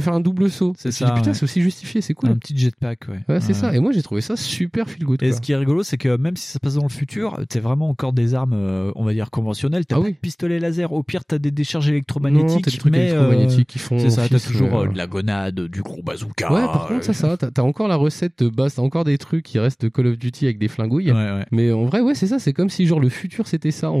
faire un double saut. C'est ça, dis, putain, ouais. c'est aussi justifié, c'est cool. Un petit jetpack, ouais. Ouais, c'est Ouais. ça. Et moi, j'ai trouvé ça super feel good. Et quoi. ce qui est rigolo, c'est que même si ça se passe dans le futur, t'as vraiment encore des armes, euh, on va dire conventionnelles. T'as Ah pas oui. de pistolet laser. Au pire, t'as des décharges Non, électromagnétiques. t'as des trucs mais, électromagnétiques euh, qui font C'est ça. T'as toujours euh, euh, de la gonade, du gros bazooka. Ouais, par contre, ça, ça, t'as t'as encore la recette de base, t'as encore des trucs qui restent de Call of Duty avec des flingouilles. Ouais, ouais. Mais en vrai, ouais, c'est ça, c'est comme si genre le futur c'était ça en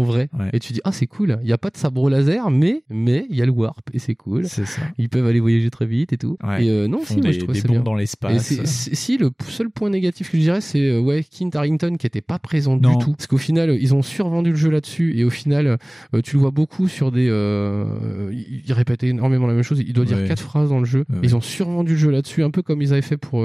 vrai. Ouais. Et tu dis, ah, c'est cool, il y a pas de sabre laser, mais mais il y a le warp et c'est cool. C'est ça. Ils peuvent aller voyager très vite et tout. Ouais. Et euh, non, Ils si, moi je des ça bien. dans l'espace. si le seul point négatif que je dirais, c'est euh, ouais, Kint Harrington qui était pas présent Non. du tout. Parce qu'au final, ils ont survendu le jeu là-dessus et au final, euh, tu le vois beaucoup sur des. Euh, il il répétait énormément la même chose. Il doit dire Ouais. quatre phrases dans le jeu. Ouais. Ils ont survendu le jeu là-dessus, un peu comme ils avaient fait pour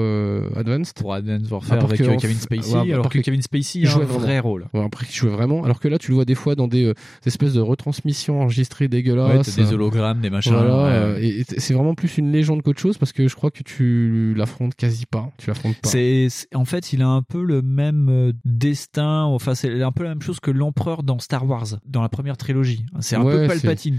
Advanced. Pour Advanced Warfare Alors avec que Kevin Spacey, alors alors que que- Kevin Spacey il a un jouait vrai rôle. Après, il jouait vraiment. Alors que là, tu le vois des fois dans des, espèces de retransmissions enregistrées dégueulasses. des hologrammes, des machins. Voilà, et c'est vraiment plus une légende qu'autre chose parce que je crois que tu l'affrontes quasi pas. Tu l'affrontes pas. C'est en fait, il a un peu le même euh, destin. Enfin, c'est un peu la même chose que l'empereur dans Star Wars, dans la première trilogie. C'est un Ouais, peu Palpatine,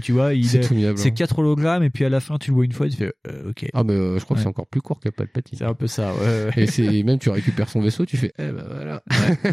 tu vois. Il c'est hein. quatre hologrammes et puis à la fin, tu le vois une fois, tu fais euh, ok. Ah, mais euh, je crois que c'est encore plus court que Palpatine. C'est un peu ça. Ouais. Et c'est et même tu récupères son vaisseau, tu fais eh ben voilà.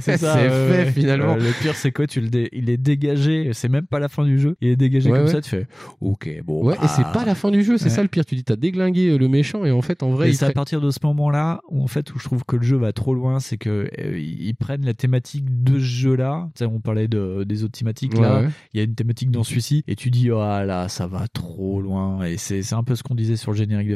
c'est ça. c'est ouais, fait finalement. Le pire, c'est quoi Tu le dé- il est dégagé. C'est même pas la fin du jeu. Il est dégagé comme ça. Tu fais ok. Bon. Ouais, bah, et c'est pas la fin du jeu, c'est ça le pire. Tu dis t'as déglingué euh, le méchant et en fait en vrai et il c'est à partir de ce moment-là où en fait où je trouve que le jeu va trop loin, c'est que euh, ils prennent la thématique de ce jeu-là. Tu sais, on parlait de, des autres thématiques là. Ouais, ouais. Il y a une thématique dans celui-ci et tu dis oh là ça va trop loin et c'est c'est un peu ce qu'on disait sur le générique de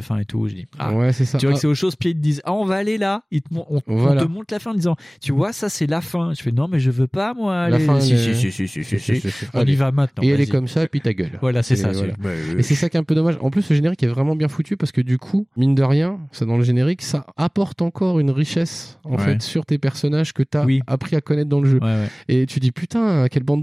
fin et tout. Je dis ah, Ouais, c'est ça. Tu vois Ah. que c'est autre chose. Puis ils te disent ah on va aller là. Ils te, on, on Voilà. te montre la fin en disant tu vois ça c'est la fin. Je fais non mais je veux pas moi. La aller. fin, si, si, est- si, si, si, si, si. si. On Allez. y va maintenant. Et elle est comme ça, et puis ta gueule. Voilà, c'est ça, voilà. c'est- bah, Et c'est ça qui est un peu dommage. En plus, le générique est vraiment bien foutu parce que du coup, mine de rien, ça dans le générique, ça apporte encore une richesse en Ouais. fait sur tes personnages que t'as Oui. appris à connaître dans le jeu. Ouais, ouais. Et tu dis putain, quelle bande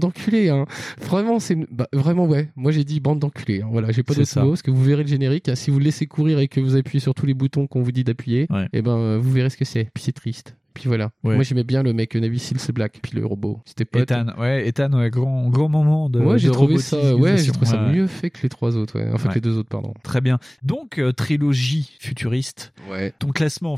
d'enculés. Hein. Vraiment, c'est bah, vraiment ouais. Moi j'ai dit bande d'enculés. hein. Voilà, j'ai pas C'est d'autre ça. mot parce que vous verrez le générique. Si vous le laissez courir et que vous appuyez sur tous les boutons qu'on vous dit d'appuyer, et ben euh, vous verrez ce que c'est. Puis c'est triste. Puis voilà. Ouais. Moi j'aimais bien le mec Navy Seals Black, puis le robot. C'était pas. Ethan, ouais, Ethan, ouais, grand, grand moment de. Ouais, j'ai trouvé ça. Ouais, j'ai trouvé ça mieux fait que les trois autres. Ouais. Enfin que les deux autres, pardon. Très bien. Donc, euh, trilogie futuriste. Ouais. Ton classement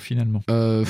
finalement. Euh,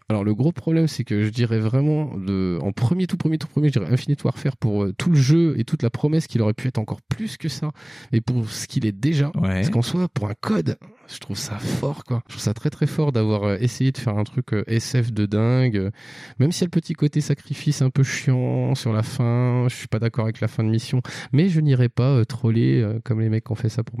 alors le gros problème c'est que je dirais vraiment le, en premier tout premier tout premier je dirais Infinite Warfare pour euh, tout le jeu et toute la promesse qu'il aurait pu être encore plus que ça et pour ce qu'il est déjà Ouais. parce qu'en soi pour un code je trouve ça fort quoi. Je trouve ça très très fort d'avoir euh, essayé de faire un truc euh, SF de dingue euh, même si y a le petit côté sacrifice un peu chiant sur la fin je suis pas d'accord avec la fin de mission mais je n'irai pas troller comme les mecs qui ont fait ça pour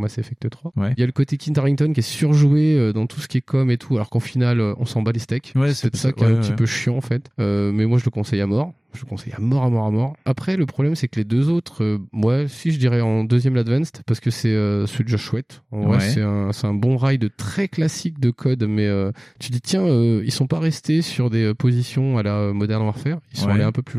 Mass Effect 3 Ouais. il y a le côté Harington qui est surjoué dans tout ce qui est com et tout alors qu'en final on s'en bat les steaks. Ouais, c'est ça qui est ouais, un petit peu chiant en fait. Euh, mais moi je le conseille à mort je le conseille à mort à mort à mort après le problème c'est que les deux autres euh, ouais si je dirais en deuxième l'Advanced parce que c'est euh, celui déjà chouette en vrai Ouais. c'est un, un bon ride très classique de code mais euh, tu dis tiens euh, ils sont pas restés sur des euh, positions à la Modern Warfare ils sont Ouais. allés un peu plus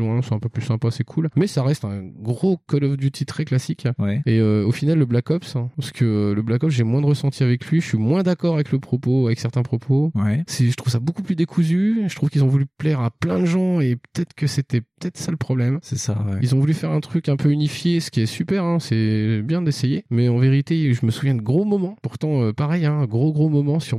loin ils sont un peu plus sympas c'est cool mais ça reste un gros Call of Duty très classique Ouais. et au final, le Black Ops, hein, parce que le Black Ops, j'ai moins de ressenti avec lui, je suis moins d'accord avec le propos, avec certains propos. Ouais. Je trouve ça beaucoup plus décousu. Je trouve qu'ils ont voulu plaire à plein de gens et peut-être que c'était peut-être ça le problème. C'est ça. Ouais. Ils ont voulu faire un truc un peu unifié, ce qui est super, hein, c'est bien d'essayer. Mais en vérité, je me souviens de gros moments. Pourtant, euh, pareil, hein, gros gros moments sur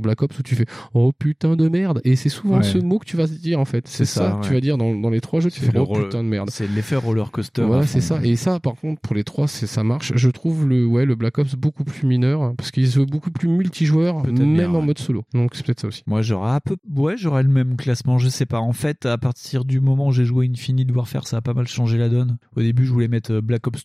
Black Ops où tu fais oh putain de merde. Et c'est souvent Ouais. ce mot que tu vas dire en fait. C'est ça, tu vas dire dans, dans les trois jeux. Tu fais oh putain de merde. C'est l'effet roller coaster. Ouais, c'est ça. Et ça, par contre, pour les trois, ça marche. Je trouve le ouais le Black Ops beaucoup plus mineur hein, parce qu'il se veut beaucoup plus multijoueur, même bien, en mode solo. Donc c'est peut-être ça aussi. Moi, j'aurais un peu, ouais, j'aurais le même classement. Je sais pas. En fait, à partir du moment où j'ai joué Infinite Warfare, ça a pas mal changé la donne. Au début, je voulais mettre euh, Black Ops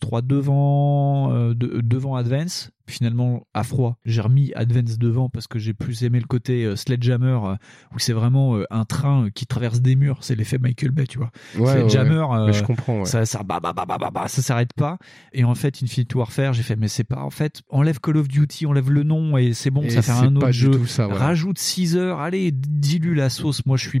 3 devant, euh, de- devant Advance. Finalement, à froid, j'ai remis Advance devant parce que j'ai plus aimé le côté euh, Sledgehammer euh, où c'est vraiment euh, un train euh, qui traverse des murs. C'est l'effet Michael Bay, tu vois. Ouais, Sledgehammer, ouais, euh, je comprends. Ouais. ça, ça, bah, bah, bah, ça s'arrête pas. Et en fait, Infinite Warfare, j'ai fait, mais c'est pas, en fait, enlève Call of Duty, enlève le nom et c'est bon, Et ça fait un autre jeu. ça. Rajoute 6 heures, allez, dilue la sauce. Moi, je suis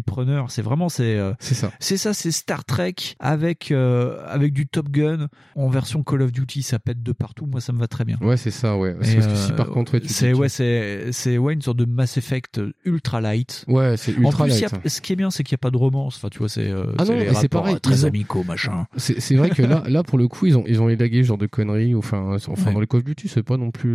preneur. C'est vraiment, c'est, C'est ça. c'est ça, c'est Star Trek avec avec du Top Gun en version Call of Duty, ça pète de partout. Moi, ça me va très bien. Ouais, c'est ça, ouais. Et, C'est parce que si euh, par contre, ouais, c'est ouais, c'est c'est ouais une sorte de Mass Effect ultra light. Ouais, c'est En ultra plus, il y light. a- ce qui est bien, c'est qu'il n'y a pas de romance. Enfin, tu vois, c'est euh, Ah non, c'est pareil, euh, très ont- amicaux, machin. C'est c'est vrai que là, là pour le coup, ils ont ils ont élagué ce genre de conneries. Enfin, enfin Ouais. dans les Call of Duty, c'est pas non plus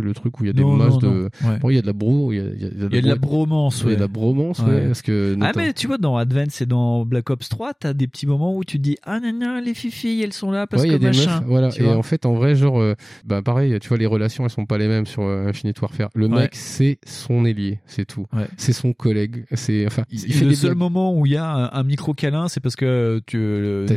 le truc où il y a des Non, masses non, de. non, ouais. Bon, il y a de la bro, il y a, il y a- Il y a de la bromance, Il y a de la ouais. bromance, ouais, Ouais. parce que. Ah mais tu vois dans Advance et dans Black Ops 3 t'as des petits moments où tu te dis ah non non les filles elles sont là parce ouais, il y que a des machin meufs, voilà. Et en fait, en vrai, genre, euh, bah pareil, tu vois, les relations, elles sont pas les mêmes sur euh, Infinite Warfare. Le Ouais. mec, c'est son ailier, c'est tout. C'est son collègue, c'est, enfin, il, il fait le seul blagues. moment où il y a un, un micro câlin c'est parce que tu le T'as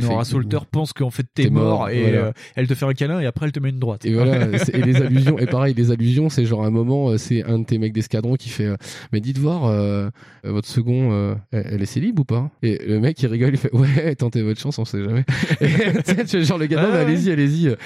Nora Salter pense qu'en fait t'es mort, mort, et voilà. euh, elle te fait un câlin et après elle te met une droite Et voilà, et les allusions, et pareil, les allusions, c'est genre un moment, euh, c'est un de tes mecs d'escadron qui fait, euh, mais dites voir, euh, euh, votre second, euh, elle, elle est célib ou pas? Et le mec il rigole, il fait, ouais, tentez votre chance, on sait jamais. Et, tu tu genre le gars, Ouais, allez-y, allez-y, euh,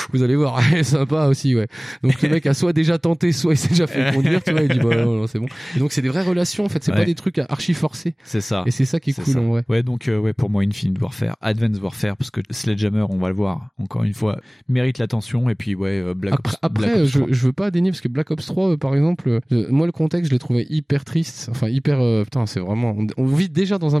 vous allez voir, elle est sympa aussi, ouais. Donc le mec a soit déjà tenté, soit il s'est déjà fait conduire, tu vois, il dit, bah non, non, c'est bon. Et donc c'est des vraies relations, en fait, c'est Ouais. pas des trucs archi forcés. c'est ça Et c'est ça qui est cool ça. en vrai. ouais donc euh, ouais pour moi Infinite Warfare Advance Warfare parce que Sledgehammer on va le voir encore une fois mérite l'attention et puis ouais euh, Black Après, Ops après Black Ops je, 3. je veux pas dénier parce que Black Ops 3, euh, par exemple, euh, moi le contexte, je l'ai trouvé hyper triste. Enfin, hyper. euh, putain, c'est vraiment. On, on vit déjà dans un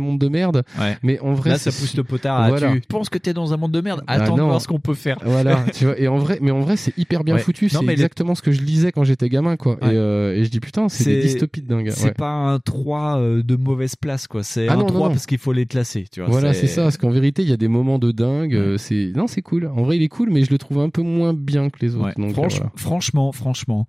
monde de merde. Ouais. Mais en vrai. là ça pousse le potard à Voilà. tu penses que t'es dans un monde de merde Bah attends de non. voir ce qu'on peut faire Voilà, tu vois. Et en vrai, mais en vrai, c'est hyper bien Ouais. foutu. C'est exactement ce que je lisais quand j'étais gamin, quoi. Ouais. Et, euh, et je dis putain, c'est des dystopies de dingue. C'est Ouais. pas un 3 euh, de mauvaise place, quoi. C'est Ah un non, non, 3 non. parce qu'il faut les classer, tu vois. Voilà, c'est ça. Parce qu'en vérité, il y a des moments de dingue. euh, C'est non, c'est cool. En vrai, il est cool, mais je le trouve un peu moins bien que les autres. Ouais. Donc, Franch- voilà. Franchement, franchement,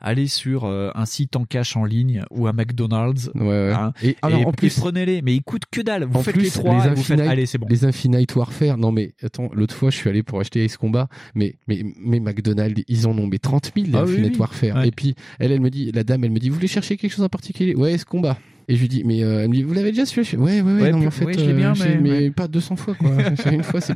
allez sur euh, un site en cash en ligne ou un McDonald's. Ouais, ouais. hein, Et alors, en plus- prenez-les, mais ils coûtent que dalle. Vous en faites plus, les 3 et vous faites, allez, c'est bon. Les Infinite Warfare. Non, mais attends, l'autre fois, je suis allé pour acheter Ace Combat, mais, mais, mais McDonald's, ils en ont mais 30 000, les Ah oui. Ouais. Et puis, elle, elle me dit, la dame, elle me dit, vous voulez chercher quelque chose en particulier? Ouais, Ace Combat. Et je lui dis, mais euh, elle me dit, vous l'avez déjà su? Ouais, ouais, ouais, Ouais, non, mais en fait, je l'ai euh, bien, j'ai- mais- ouais. pas 200 fois, quoi. une fois, c'est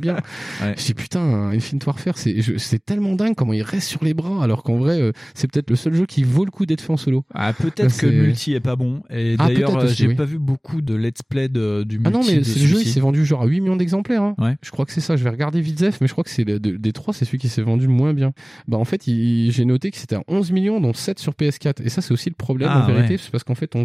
bien. Ouais. Je dis, putain, Infinite Warfare, c'est tellement dingue comment il reste sur les bras, alors qu'en vrai, euh, c'est peut-être le seul jeu qui vaut le coup d'être fait en solo. Ah, peut-être que le multi est pas bon. Et Ah, d'ailleurs, j'ai oui. pas vu beaucoup de let's play de, du multi. Ah non, mais c'est le jeu, il s'est vendu genre à 8 millions d'exemplaires. Hein. Ouais. Je crois que c'est ça. Je vais regarder vite Zef, mais je crois que c'est de- des trois, c'est celui qui s'est vendu le moins bien. Bah en fait, j'ai noté que c'était à 11 millions, dont 7 sur PS4. Et ça, c'est aussi le problème Ah, en vérité, parce qu'en fait, on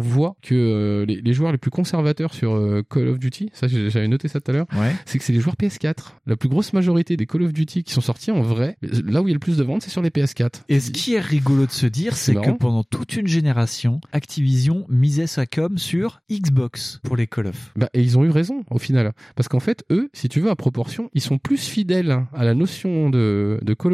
voit que euh, les, les joueurs les plus conservateurs sur euh, Call of Duty, ça j'avais noté ça tout à l'heure, Ouais. c'est que c'est les joueurs PS4. La plus grosse majorité des Call of Duty qui sont sortis en vrai, là où il y a le plus de ventes, c'est sur les PS4. Et ce qui est rigolo de se dire, c'est que pendant toute une génération, Activision misait sa com sur Xbox pour les Call of. Bah, et ils ont eu raison au final. Parce qu'en fait, eux, si tu veux, à proportion, ils sont plus fidèles à la notion de, de Call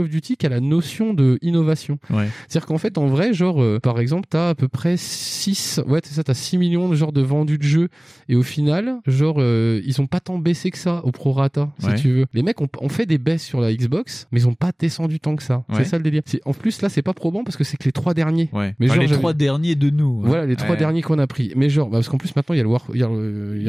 of Duty qu'à la notion de innovation. Ouais. C'est-à-dire qu'en fait, en vrai, genre, euh, par exemple, t'as à peu près 6, ouais, c'est ça, t'as 6 millions de genre de vendus de jeux. Et au final, genre, euh, ils ont pas tant baissé que ça au prorata, si Ouais. tu veux. Les mecs ont, ont fait des baisses sur la Xbox, mais ils ont pas descendu tant que ça. Ouais. C'est ça le délire. C'est- En plus, là, c'est pas probant parce que c'est que les trois derniers. Ouais. Mais Enfin, genre, les trois derniers de nous. hein. Voilà, les trois derniers qu'on a pris. Mais genre, bah, parce qu'en plus, maintenant, il y a le, War, il y a le, y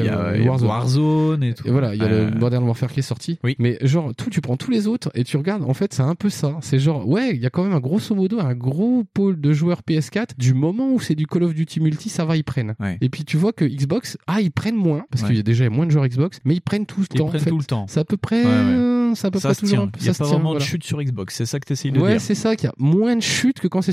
a y le Warzone. Warzone et tout. Et voilà, il y a Euh, le Modern Warfare qui est sorti. Oui. Mais genre, tout, tu prends tous les autres et tu regardes, en fait, c'est un peu ça. C'est genre, ouais, il y a quand même un grosso modo un gros pôle de joueurs PS4. Du moment où c'est du Call of Duty multi, ça va, ils prennent. Ouais. Et puis tu vois que Xbox, ah, ils prennent moins, parce Ouais. qu'il y a déjà moins de joueurs Xbox, mais ils prennent tout le Ils temps. en prennent fait. tout le temps. C'est à peu près, Ouais, ouais. c'est à peu ça près se toujours. tient. Il n'y a ça pas tient, vraiment voilà. de chute sur Xbox. C'est ça que tu essayes de Ouais, dire. c'est ça, qu'il y a moins de chutes que quand c'est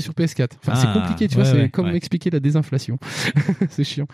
sur PS4. Enfin, Ah, c'est compliqué, tu vois, ouais, c'est ouais, comme ouais. expliquer la désinflation. c'est chiant.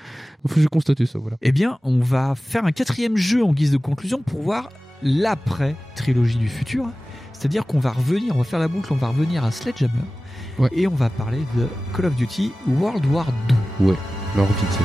Faut que j'ai constaté ça, voilà. Eh bien, on va faire un quatrième jeu en guise de conclusion pour voir l'après trilogie du futur. C'est-à-dire qu'on va revenir, on va faire la boucle, on va revenir à Sledgehammer. Ouais. Et on va parler de Call of Duty World War 2. Ouais, alors vite,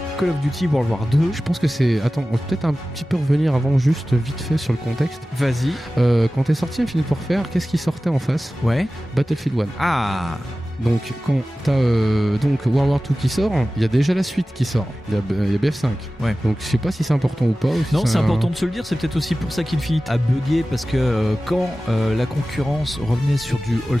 Call of Duty World War 2. Je pense que c'est. Attends, on va peut-être un petit peu revenir avant, juste vite fait sur le contexte. Vas-y. Euh, quand est sorti Infinite Warfare, qu'est-ce qui sortait en face? Ouais. Battlefield 1. Ah Donc quand t'as euh, donc World War 2 qui sort, il y a déjà la suite qui sort. Il y a, il y a BF5. Ouais. Donc je sais pas si c'est important ou pas. ou si Non, c'est un- important de se le dire, c'est peut-être aussi pour ça qu'Infinite a bugué, parce que euh, quand euh, la concurrence revenait sur du old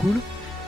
school,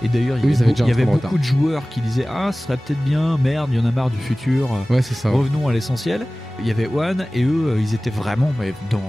et d'ailleurs il y Oui, avait, il y beaucoup de joueurs qui disaient Ah, ce serait peut-être bien, merde, il y en a marre du futur, Ouais, c'est ça. revenons à l'essentiel. Il y avait One, et eux, euh, ils étaient vraiment mais dans,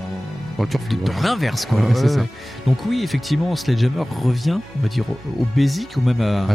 Dans l'inverse, quoi. Ouais, Ouais, c'est ouais. ça. Donc, oui, effectivement, Sledgehammer revient, on va dire, au, au basic, ou même à,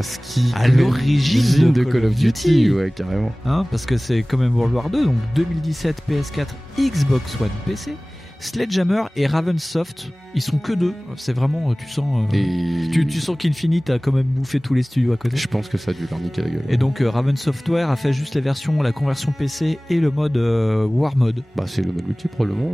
à l'origine de, Call of Duty, ouais, carrément. Hein, parce que c'est quand même World War 2, donc 2017 PS4, Xbox One, PC. Sledgehammer et Ravensoft, ils sont que deux. C'est vraiment, euh, tu sens, euh, Et tu, tu sens qu'Infinite a quand même bouffé tous les studios à côté. je pense que ça a dû leur niquer la gueule. Et donc euh, Raven Software a fait juste la version, la conversion PC et le mode euh, War Mode. Bah c'est le mode multi probablement.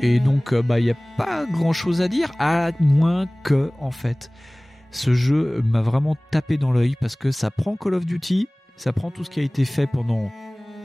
Et donc bah il y a pas grand chose à dire à moins que en fait ce jeu m'a vraiment tapé dans l'œil parce que ça prend Call of Duty, ça prend tout ce qui a été fait pendant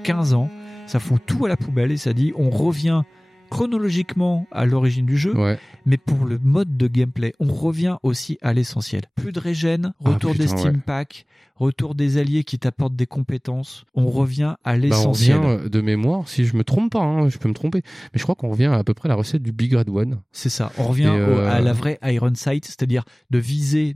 15 ans, ça fout tout à la poubelle et ça dit on revient chronologiquement à l'origine du jeu, Ouais. mais pour le mode de gameplay, on revient aussi à l'essentiel. Plus de régène, Ah, retour des putain, Steam ouais. Packs, retour des alliés qui t'apportent des compétences. On revient à Bah, on l'essentiel. revient euh, de mémoire, si je me trompe pas, hein, je peux me tromper, mais je crois qu'on revient à, à peu près à la recette du Big Red One. C'est ça. On revient au- euh, à la vraie Iron Sight, c'est-à-dire de viser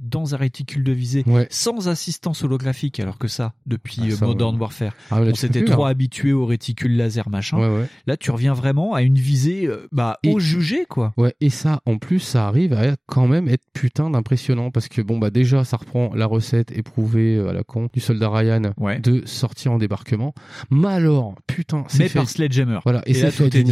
dans un réticule de visée Ouais. sans assistance holographique, alors que ça, depuis Ah, euh, ça, Modern ouais. Warfare, Ah, là, on s'était trop là. habitué au réticule laser machin. Ouais. Là, tu reviens vraiment à une visée bah, Et- au jugé, quoi. Ouais, et ça, en plus, ça arrive à quand même être putain d'impressionnant parce que bon, bah déjà, ça reprend la recette éprouvée à la con du soldat Ryan Ouais. de sortir en débarquement. Mais alors, putain, c'est Mais fait. par Sledgehammer. Voilà, et, Et c'est fait d'une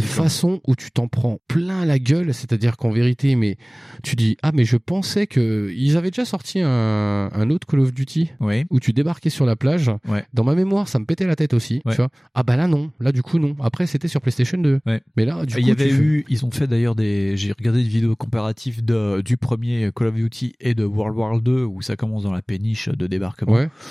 façon où tu t'en prends plein la gueule, c'est-à-dire qu'en vérité, mais tu dis ah mais je pensais que ils avaient déjà sorti un, un autre Call of Duty Oui. où tu débarquais sur la plage. Ouais. Dans ma mémoire, ça me pétait la tête aussi, Ouais. tu vois. Ah bah là non, là du coup non. Après c'était sur PlayStation 2. Ouais. Mais là du Il coup y avait eu, ils ont fait d'ailleurs des, j'ai regardé des vidéos comparatives de, du premier Call of Duty et de World War 2 où ça commence dans la péniche de débarquement. Ouais.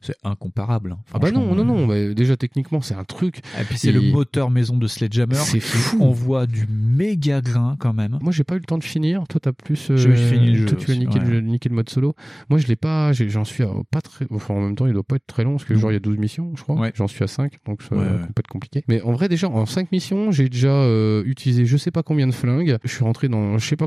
C'est incomparable. hein, Ah bah non, non, non, bah, déjà techniquement c'est un truc. Et puis c'est Et- le moteur maison de Sledgehammer. C'est fou. On voit du méga grain quand même. Moi j'ai pas eu le temps de finir. Toi t'as plus. euh, J'ai fini le jeu Toi tu as niqué, ouais. le, niqué le mode solo. Moi je l'ai pas. J'en suis à pas très. Enfin en même temps il doit pas être très long parce que genre il y a 12 missions je crois. Ouais. J'en suis à 5 donc ça va pas être compliqué. Mais en vrai déjà en 5 missions j'ai déjà euh, utilisé je sais pas combien de flingues. Je suis rentré dans je sais pas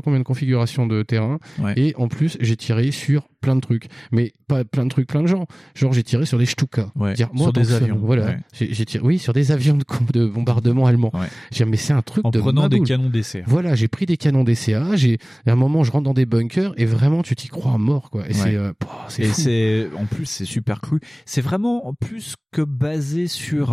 combien de configurations de terrain. Et en plus j'ai tiré sur plein de trucs. Mais pas plein de trucs, plein de gens. Genre j'ai tiré sur des Stuka. Ouais, Dire, sur en des avions, Voilà. ouais. J'ai tiré. Oui sur des avions de, bombardement allemands. Ouais. J'ai dit, mais c'est un truc En de prenant des canons d'essai. Voilà, j'ai pris des canons DCA, j'ai à un moment je rentre dans des bunkers et vraiment tu t'y crois à mort quoi. Et c'est euh, c'est en plus c'est super cru. C'est vraiment plus que basé sur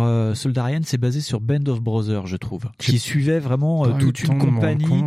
euh, Soldarian, c'est basé sur Band of Brothers, je trouve, qui suivait vraiment euh, toute une compagnie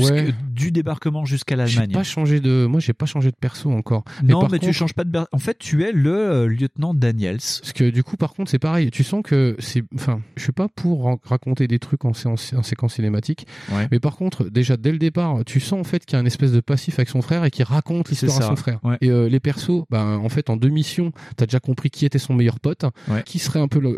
Ouais. du débarquement jusqu'à J'ai l'Allemagne. pas changé de moi j'ai pas changé de perso encore. Non, mais tu contre- changes pas de. En fait, tu es le euh, lieutenant Daniels. Parce que du coup, par contre, c'est pareil. Tu sens que c'est. Enfin, je suis pas pour ra- raconter des trucs en, séance- en séquence cinématique. Ouais. Mais par contre, déjà dès le départ, tu sens en fait qu'il y a un espèce de passif avec son frère et qui raconte l'histoire à son frère. Ouais. Et euh, les persos, ben en fait, en deux missions, t'as déjà compris qui était son meilleur pote, Ouais. Qui serait un peu le,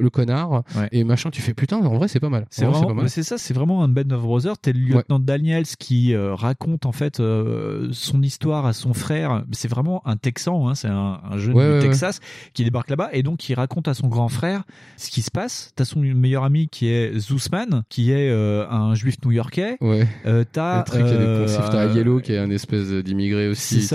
le connard, Ouais. et machin. Tu fais putain, en vrai, c'est pas mal. C'est En vrai, vraiment, c'est ça, c'est vraiment un Band of Brothers. T'es le lieutenant Daniels qui euh, raconte en fait euh, son histoire à son frère. C'est vraiment un Texan, hein, c'est un, un jeune Ouais, du ouais, Texas qui débarque là-bas et donc qui raconte à son grand frère ce qui se passe. T'as son meilleur ami qui est Zussman, qui est euh, un juif new-yorkais. Ouais. T'as. T'as Yellow qui est un espèce d'immigré aussi c'est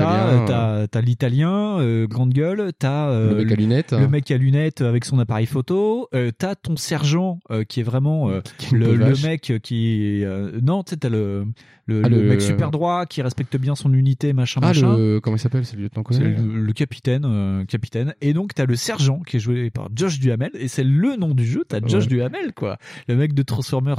ça, t'as l'italien, grande gueule, t'as Le mec à lunettes. le mec à lunettes avec son appareil photo, euh, t'as ton sergent euh, qui est vraiment euh, Qui est une le, mec qui non, tu sais t'as le le, Ah, le le- mec super droit qui respecte bien son unité machin Ah, machin. le, comment il s'appelle C'est le lieutenant C'est colonel le, capitaine, capitaine. Et donc, t'as le sergent qui est joué par Josh Duhamel. Et c'est le nom du jeu. T'as Josh Ouais. Duhamel, quoi. Le mec de Transformers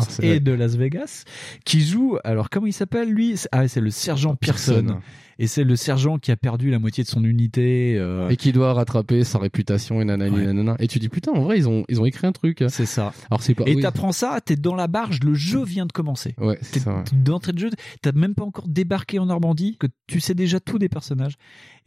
Ah, et vrai. de Las Vegas. Qui joue, alors, comment il s'appelle, lui? C'est- Ah, c'est le sergent Pearson. Pearson. Et c'est le sergent qui a perdu la moitié de son unité. euh, Et qui doit rattraper sa réputation et nanani Ouais. nanana. Et tu dis putain, en vrai, ils ont, ils ont écrit un truc. C'est ça. Alors c'est pas. Et oui. t'apprends ça, t'es dans la barge, le jeu vient de commencer. Ouais, c'est T'es ça. ouais. d'entrée de jeu, t'as même pas encore débarqué en Normandie, que tu sais déjà tout des personnages.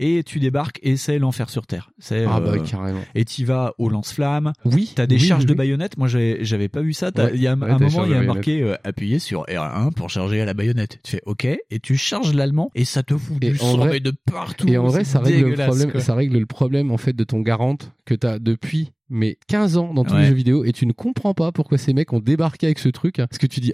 Et tu débarques et c'est l'enfer sur Terre. C'est, Ah euh, bah carrément. et tu vas au lance-flamme. Oui. T'as des oui, charges oui, de baïonnette. Moi, j'avais pas vu ça. Ouais. Il y a un, moment, il y a marqué euh, appuyer sur R1 pour charger à la baïonnette. Tu fais OK et tu charges l'allemand et ça te fout du en sang vrai- mais de partout. Et en vrai, ça règle le problème, quoi. ça règle le problème en fait de ton garante que t'as depuis mais 15 ans dans tous Ouais. les jeux vidéo et tu ne comprends pas pourquoi ces mecs ont débarqué avec ce truc. Parce que tu dis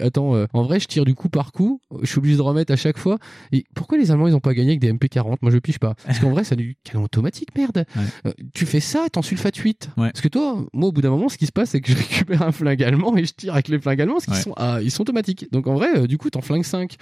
attends euh, en vrai je tire du coup par coup je suis obligé de remettre à chaque fois. Et pourquoi les allemands ils ont pas gagné avec des MP40 moi je pige pas. Parce qu'en vrai c'est du canon automatique merde. Euh, tu fais ça t'en sulfate 8 parce que toi moi au bout d'un moment ce qui se passe c'est que je récupère un flingue allemand et je tire avec les flingues allemands parce qu'ils sont ah, ils sont automatiques. Donc en vrai euh, du coup t'en flingues 5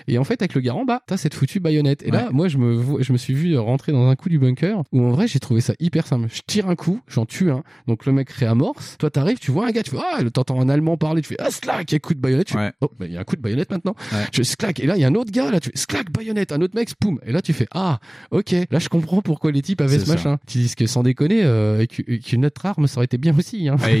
et en fait avec le garant bah t'as cette foutue baïonnette. Et là moi je me je me suis vu rentrer dans un coup du bunker où en vrai j'ai trouvé ça hyper simple. Je tire un coup j'en tue un donc le mec réamorce toi t'arrives tu vois un gars tu fais ah t'entends un allemand parler tu fais ah slack et coup de baïonnette tu fais, oh bah il y a un coup de baïonnette maintenant tu fais slack et là il y a un autre gars là tu fais slack baïonnette un autre mec poum et là tu fais ah ok là je comprends pourquoi les types avaient ce ça. machin tu dis que sans déconner euh, avec, avec une autre arme ça aurait été bien aussi hein. Et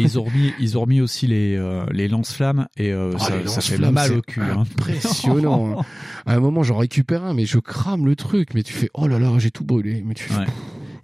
ils ont remis, ils ont remis aussi les, euh, les lance-flammes et euh, Ah, ça, les ça fait mal au cul. hein. Impressionnant. hein. À un moment, j'en récupère un, mais je crame le truc. Mais tu fais, oh là là, j'ai tout brûlé. Mais tu fais, Ouais.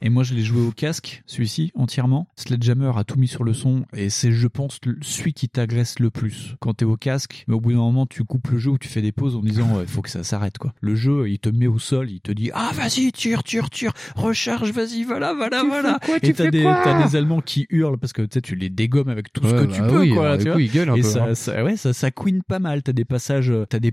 Et moi, je l'ai joué au casque, celui-ci, entièrement. Sledgehammer a tout mis sur le son et c'est, je pense, celui qui t'agresse le plus quand t'es au casque. Mais au bout d'un moment, tu coupes le jeu ou tu fais des pauses en disant, il faut que ça s'arrête, quoi. Le jeu, il te met au sol, il te dit, ah, vas-y, tire, tire, tire, recharge, vas-y, voilà, voilà, Tu voilà. quoi, tu et t'as fais des, quoi t'as des Allemands qui hurlent parce que tu les dégommes avec tout ce que tu bah peux, oui, quoi. tu vois. coup, ils gueulent un et peu, ça, hein. ça, ouais, ça, ça queen pas mal. T'as des passages, t'as des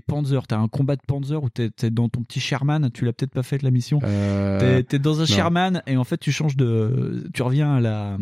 panzers, t'as un combat de panzer où t'es, dans ton petit Sherman, tu l'as peut-être pas fait la mission. Euh, T'es, t'es dans un non. Sherman et en fait tu changes de, tu reviens à la,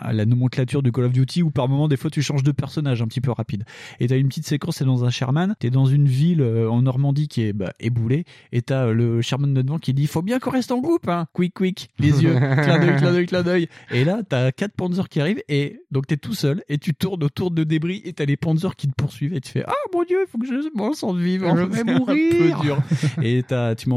à la nomenclature de Call of Duty où par moment des fois tu changes de personnage un petit peu rapide. Et t'as une petite séquence, c'est dans un Sherman, t'es dans une ville euh, en Normandie qui est bah, éboulée et t'as euh, le Sherman de devant qui dit faut bien qu'on reste en groupe, hein. Quick, quick, les yeux, clin d'œil, clin d'œil, clin d'œil. Et là t'as quatre Panzers qui arrivent et donc t'es tout seul et tu tournes autour de débris et t'as les Panzers qui te poursuivent et tu fais ah mon dieu, il faut que je m'en sente vivant, Je vais C'est un mourir. peu dur. Et t'as, tu m'as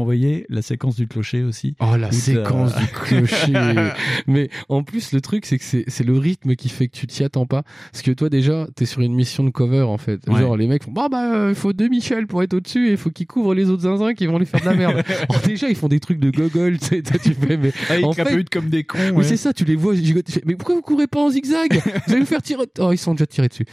envoyé la séquence du clocher aussi. Oh la séquence du clocher. Mais en plus le truc c'est que c'est c'est le rythme qui fait que tu t'y attends pas. Parce que toi déjà t'es sur une mission de cover en fait. Ouais. Genre les mecs font bah bah il faut deux Michel pour être au dessus et il faut qu'ils couvrent les autres zinzins qui vont les faire de la merde. Alors déjà ils font des trucs de gogol tu sais toi, tu fais mais Ah, ils en fait comme des cons. Ouais. c'est ça, tu les vois gigoter. Mais pourquoi vous courez pas en zigzag? Vous allez vous faire tirer. Oh, ils sont déjà tirés dessus.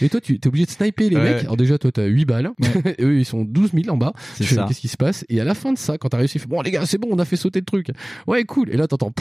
Et toi, tu es obligé de sniper les Ouais. mecs. Alors, déjà, toi, t'as 8 balles. Et eux, ils sont 12 000 en bas. Qu'est-ce qui se passe? Et à la fin de ça, quand t'as réussi, Bon, les gars, c'est bon, on a fait sauter le truc. Ouais, cool. Et là, t'entends.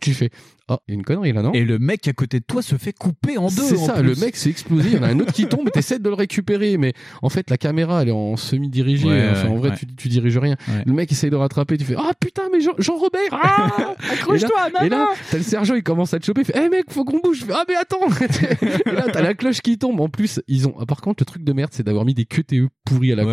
Tu fais Oh, il y a une connerie là, non Et le mec à côté de toi se fait couper en deux. c'est ça, plus. le mec s'est explosé, il y en a un autre qui tombe et t'essaies de le récupérer, mais en fait la caméra elle est en semi-dirigée, Ouais, enfin en vrai ouais. tu, tu diriges rien. Le mec essaye de rattraper, tu fais Ah putain mais Jean, Jean Robert ah Accroche-toi, Et là- Et là, maman t'as le sergent, il commence à te choper, il fait Eh mec, faut qu'on bouge, je fais Ah mais attends Et là t'as la cloche qui tombe, en plus ils ont... ah, Par contre le truc de merde c'est d'avoir mis des QTE pourris à la con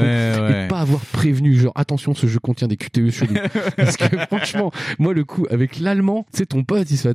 et pas avoir prévenu, genre attention ce jeu contient des QTE chelous. Parce que franchement, moi le coup avec l'allemand, sais ton pote il se fait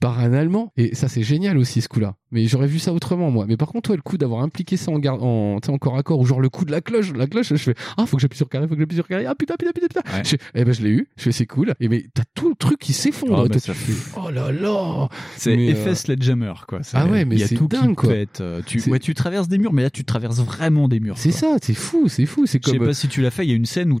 par un allemand et ça c'est génial aussi ce coup-là. Mais j'aurais vu ça autrement moi. Mais par contre toi le coup d'avoir impliqué ça en garde en en corps à corps ou genre le coup de la cloche, la cloche, je fais ah faut que j'appuie sur carré, faut que j'appuie sur carré. Ah putain putain putain putain. Je fais, eh ben je l'ai eu. Je fais c'est cool. Et mais t'as tout le truc qui s'effondre. Ça fais, oh là là. C'est effet euh, Sledgehammer, quoi. Ah ouais, mais c'est tout dingue, quoi. pète. euh, Tu, ouais, tu traverses des murs, mais là, tu traverses vraiment des murs. C'est ça, c'est fou, c'est fou, c'est Je sais comme pas si tu l'as fait. Il y a une scène où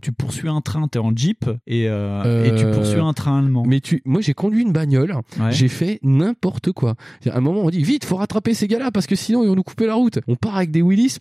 tu poursuis un train, t'es en jeep et, euh, et tu Euh, poursuis un train allemand. Mais tu, moi j'ai conduit une bagnole, Ouais. j'ai fait n'importe quoi. À un moment on dit vite, faut rattraper ces gars-là parce que sinon ils vont nous couper la route. On part avec des Willis,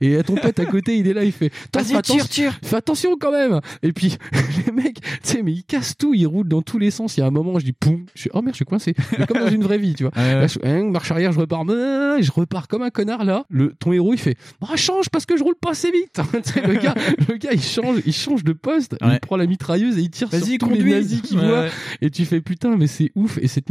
et à ton pote à côté il est là, il fait fais tire, tire. Fais attention quand même. Et puis les mecs, tu sais, mais ils cassent tout, ils roulent dans tous les sens. Il y a un moment, je dis poum, je suis oh merde, je suis coincé. Mais comme dans une vraie vie, tu vois. Ouais, ouais. Là, je, hein, marche arrière, je repars, je repars comme un connard là. Le ton héros il fait ah change parce que je roule pas assez vite. Le gars, le gars il change, il change de poste, il prend la mitrailleuse et il tire sur tous les conduis. nazis qu'il Ouais, voit. Et tu fais putain, mais c'est ouf. Et cette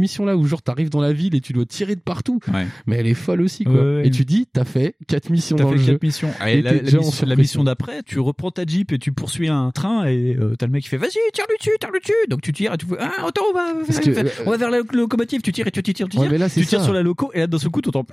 mission-là où genre t'arrives dans la ville et tu dois tirer de partout, Ouais. mais elle est folle aussi quoi. Ouais, ouais. Et tu dis, t'as fait quatre missions T'as dans fait le quatre jeu. missions. Et Et la, la mission, la surpression. mission d'après, tu reprends ta jeep et tu poursuis un train et euh, t'as le mec qui fait vas-y tire-lui dessus, tire-lui dessus. Donc tu tires et tu fais ah attends on va, Parce que, euh, on va vers la locomotive. Tu tires et tu tires, tu tires. Mais là, tu tires ça. sur la loco et là d'un seul coup t'entends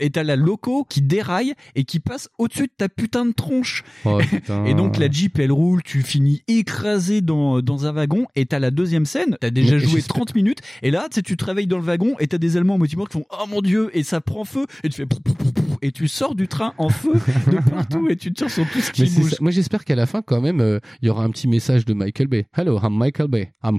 et t'as la loco qui déraille et qui passe au-dessus de ta putain de tronche. Oh, putain. Et donc la Jeep elle roule, tu finis écrasé dans, dans un wagon et t'as la deuxième scène, t'as déjà Mais joué j'espère- 30 minutes. Et là, tu te réveilles dans le wagon et t'as des Allemands en motimor qui font oh mon dieu et ça prend feu et tu fais pouf, pouf, pouf, pouf, et tu sors du train en feu de partout et tu tires sur tout ce qui bouge. Moi, j'espère qu'à la fin, quand même, euh, il y aura un petit message de Michael Bay. Hello, I'm Michael Bay. I'm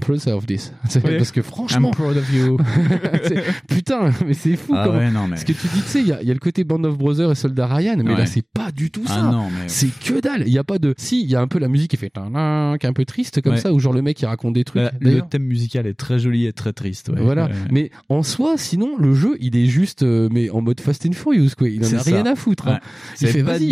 proud of this. Ouais. Parce que franchement, I'm proud of you. c'est- putain, mais c'est fou. Ah comment- ouais, non, mais- Ce que tu dis, tu sais, il y a, il y a le côté Band of Brothers et Soldat Ryan, mais Ouais. là, c'est pas du tout Ah ça. mais- C'est que dalle. Il y a pas de. Si, il y a un peu la musique qui fait qui est un peu triste comme Ouais. ça, où genre le mec il raconte des trucs. Euh, le thème musical est très joli et très triste. ouais. Voilà. Ouais. Mais en soi, sinon, le jeu, il est juste, euh, mais en mode Fast and Furious, quoi. Il en a rien à foutre. hein. Il fait, bad,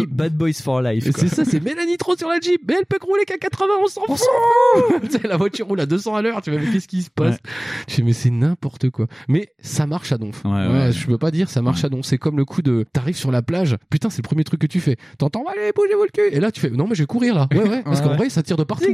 bad Boys for Life. C'est ça, c'est Mélanie trop sur la Jeep, mais elle peut rouler qu'à 80, on s'en fout. La voiture roule à 200 à l'heure, tu vois, mais qu'est-ce qui se passe? Je fais, mais c'est n'importe quoi. Mais ça marche à donf. Je peux pas dire, ça marche à donf. C'est comme le coup de, t'arrives sur la plage, putain, c'est le premier truc que tu fais. T'entends, allez, bougez-vous le cul. Et là, tu fais, non, mais je vais courir là. Ouais, ouais, parce qu'en vrai, ça tire de partout.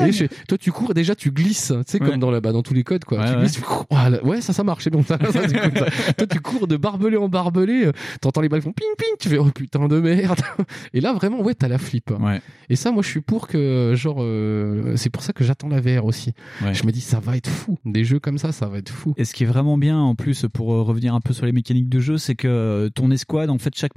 Et je fais, toi, tu cours, déjà, tu glisses, tu sais, comme dans, la, bah, dans tous les codes, quoi. Ouais, tu ouais. glisses, tu fais, voilà. ouais, ça, ça marche, c'est bon, ça, ça, c'est cool, ça. Toi, tu cours de barbelé en barbelé, euh, t'entends les balles font ping ping, tu fais, oh putain de merde. Et là, vraiment, ouais, t'as la flip. Ouais. Et ça, moi, je suis pour que, genre, euh, c'est pour ça que j'attends la VR aussi. Je me dis, ça va être fou. Des jeux comme ça, ça va être fou. Et ce qui est vraiment bien en plus pour euh, revenir un peu sur les mécaniques de jeu, c'est que ton escouade, en fait, chaque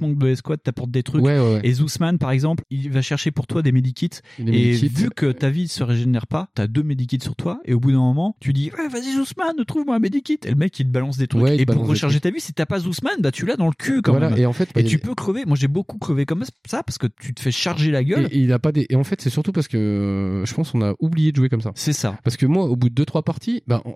membre de l'escouade t'apporte des trucs. Et Zoosman, par exemple, il va chercher pour toi des medikits. Et medikits. vu que ta vie se régénère pas, t'as deux medikits sur toi. Et au bout d'un moment, tu dis, ouais, vas-y Zoosman, trouve-moi un medikit. Et le mec, il te balance des trucs. Ouais, et pour recharger ta vie, si t'as pas Zoosman, bah tu l'as dans le cul quand Voilà, même. et en fait, bah, et tu peux crever. Moi, j'ai beaucoup crevé comme ça parce que tu te fais charger la gueule. Et, et il a pas des... et en fait, c'est surtout parce que euh, je pense qu'on a oublié de jouer comme ça. C'est ça. Parce que moi, au bout de 2-3 parties, bah, on-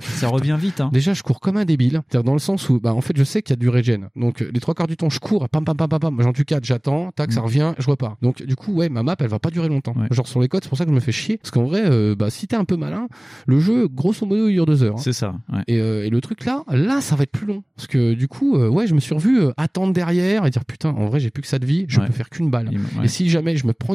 Ça revient vite. Hein. Déjà, je cours comme un débile. C'est-à-dire dans le sens où, bah, en fait, je sais qu'il y a du regen. Donc, les trois quarts du temps, je cours, pam, pam, pam, pam, pam. J'en tue quatre, j'attends, tac, ça Mm. revient, je repars. Donc, du coup, ouais, ma map, elle va pas durer longtemps. Ouais. Genre sur les codes, c'est pour ça que je me fais chier. Parce qu'en vrai, euh, bah, si t'es un peu malin, le jeu, grosso modo, il dure deux heures. hein. C'est ça. ouais. Et, euh, et le truc là, là, ça va être plus long. Parce que du coup, euh, ouais, je me suis revu euh, attendre derrière et dire putain, en vrai, j'ai plus que ça de vie, je Ouais. peux faire qu'une balle. Ouais. Et si jamais je me prends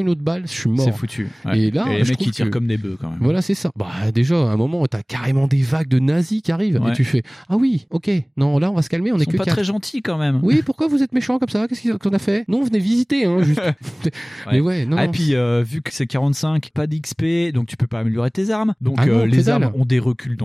une autre balle, je suis mort. C'est foutu. Et là, les je mecs qui tirent que- comme des bœufs quand même. Voilà, c'est ça. Bah, déjà, à un moment, t'as carrément des vagues de nazis qui arrivent. Et tu fais, ah oui, ok. Non, là, on va se calmer, on Ils est sont que pas quatre. très gentils quand même. Oui, pourquoi vous êtes méchants comme ça? Qu'est-ce qu'on a fait? Non, venez visiter, hein, juste. Mais ouais, non. Ah, et puis vu que c'est 45, pas d'XP, donc tu peux pas améliorer tes armes. Donc Ah les armes ont des reculs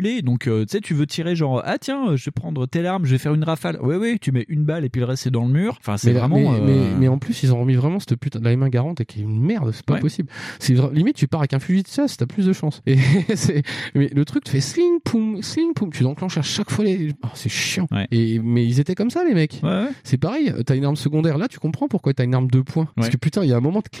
Donc euh, tu sais, tu veux tirer genre ah tiens, je vais prendre telle arme, je vais faire une rafale. Ouais ouais, tu mets une balle et puis le reste c'est dans le mur. Enfin c'est vraiment. mais, euh, mais, mais en plus, ils ont remis vraiment cette putain de la main garante et qui est une merde, c'est pas Ouais. possible. C'est limite, tu pars avec un fusil de chasse, t'as plus de chance. Et c'est, mais le truc te fait sling poum, sling poum, tu l'enclenches à chaque fois les, oh, c'est chiant. Ouais. Et, mais ils étaient comme ça, les mecs. Ouais. C'est pareil, t'as une arme secondaire là, tu comprends pourquoi t'as une arme de points. Parce que putain, il y a un moment, tu-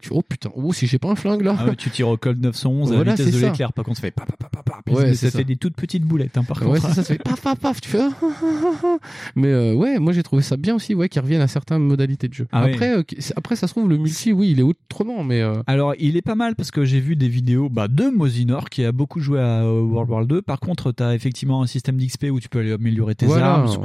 tu- oh putain, oh si j'ai pas un flingue là. Ah tu tires au Colt 911 à Voilà, la vitesse de l'éclair. Par contre, ça fait pa pa pa pa Ouais, des toutes petites boulettes. Hein, par Ouais, contre. ça, ça fait paf paf paf, tu fais. ah, ah, ah. Mais euh, ouais, moi j'ai trouvé ça bien aussi, ouais, qu'ils reviennent à certaines modalités de jeu. Ah oui. après, euh, après, ça se trouve, le multi, oui, il est autrement, mais. euh, Alors, il est pas mal parce que j'ai vu des vidéos bah, de Mosinor qui a beaucoup joué à World War 2. Par contre, tu as effectivement un système d'XP où tu peux aller améliorer tes Voilà, armes, ce ouais.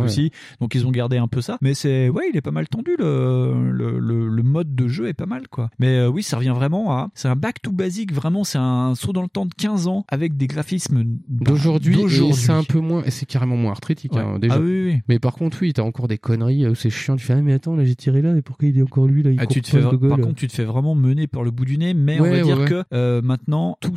coup-ci. Donc, ils ont gardé un peu ça. Mais c'est, ouais, il est pas mal tendu. Le, le, le, le mode de jeu est pas mal, quoi. Mais euh, oui, ça revient vraiment à. C'est un back to basic, vraiment. C'est un saut dans le temps de 15 ans avec des graphismes bah, D'aujourd'hui, d'aujourd'hui. c'est un peu moins, c'est carrément moins arthritique, Ouais. hein, déjà. Ah oui, oui. Mais par contre, oui, t'as encore des conneries où c'est chiant. Tu fais, ah, mais attends, là, j'ai tiré là, et pourquoi il est encore lui, là, il Ah, tu te fais, par contre, tu te fais vraiment mener par le bout du nez, mais on va ouais, dire que euh, maintenant tout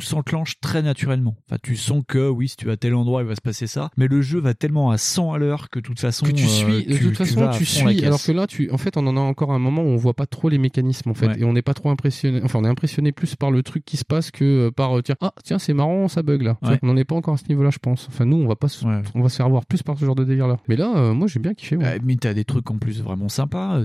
s'enclenche très naturellement. Enfin, tu sens que oui, si tu vas à tel endroit, il va se passer ça, mais le jeu va tellement à 100 à l'heure que de toute façon, que tu euh, suis, de toute façon, tu suis. Alors que là, tu, en fait, on en a encore un moment où on voit pas trop les mécanismes, en fait, et on n'est pas trop impressionné. Enfin, on est impressionné plus par le truc qui se passe que euh, par euh, tiens, ah tiens, c'est marrant, ça bug là. On n'en est pas encore à ce niveau-là, je pense. Enfin, nous, on va pas, se- Ouais. on va se faire avoir plus par ce genre de délire là. Mais là, euh, moi, j'ai bien kiffé. Euh, mais t'as des trucs en plus vraiment sympas. Euh,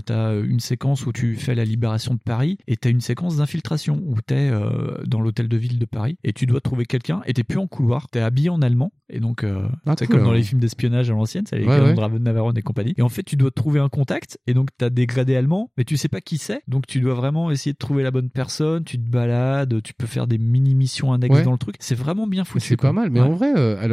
T'as une séquence où tu fais la libération de Paris et t'as une séquence d'infiltration où t'es euh, dans l'hôtel de ville de Paris et tu dois trouver quelqu'un et t'es plus en couloir. T'es habillé en allemand et donc euh, Ah, c'est cool, comme dans les films d'espionnage à l'ancienne, c'est les Ouais, Navarone et compagnie. Et en fait, tu dois trouver un contact et donc t'as des gradés allemands, mais tu sais pas qui c'est. Donc tu dois vraiment essayer de trouver la bonne personne. Tu te balades, tu peux faire des mini missions annexes dans le truc. C'est vraiment bien foutu. C'est pas mal, mais en vrai, euh, elle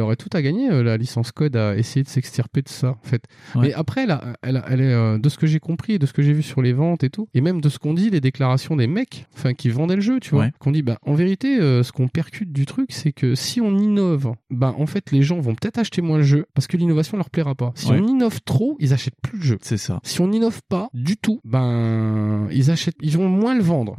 aurait tout à gagner, euh, la licence code, à essayer de s'extirper de ça, en fait. Ouais. Mais après, elle, a- elle, a- elle est, euh, de ce que j'ai compris et de ce que j'ai vu sur les ventes et tout, et même de ce qu'on dit, les déclarations des mecs, enfin, qui vendaient le jeu, tu vois, Ouais. qu'on dit, bah, en vérité, euh, ce qu'on percute du truc, c'est que si on innove, bah, en fait, les gens vont peut-être acheter moins le jeu parce que l'innovation leur plaira pas. Si Ouais. on innove trop, ils achètent plus le jeu. C'est ça. Si on n'innove pas du tout, ben ils achètent, ils vont moins le vendre.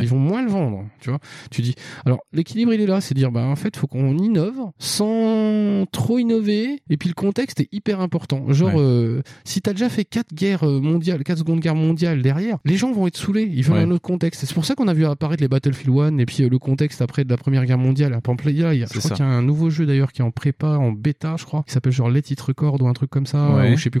Ils vont moins le vendre. Tu vois. Tu dis. Alors l'équilibre il est là, c'est dire ben en fait faut qu'on innove sans sans trop innover. Et puis le contexte est hyper important. Genre, Ouais. euh, si t'as déjà fait quatre guerres euh, mondiales, quatre secondes guerres mondiales derrière, les gens vont être saoulés. Ils veulent Ouais. un autre contexte. C'est pour ça qu'on a vu apparaître les Battlefield 1 et puis euh, le contexte après de la Première Guerre mondiale. Par exemple, là, il y a, je C'est crois ça. qu'il y a un nouveau jeu d'ailleurs qui est en prépa, en bêta, je crois, qui s'appelle genre Let It Record ou un truc comme ça, Ouais. ou je sais plus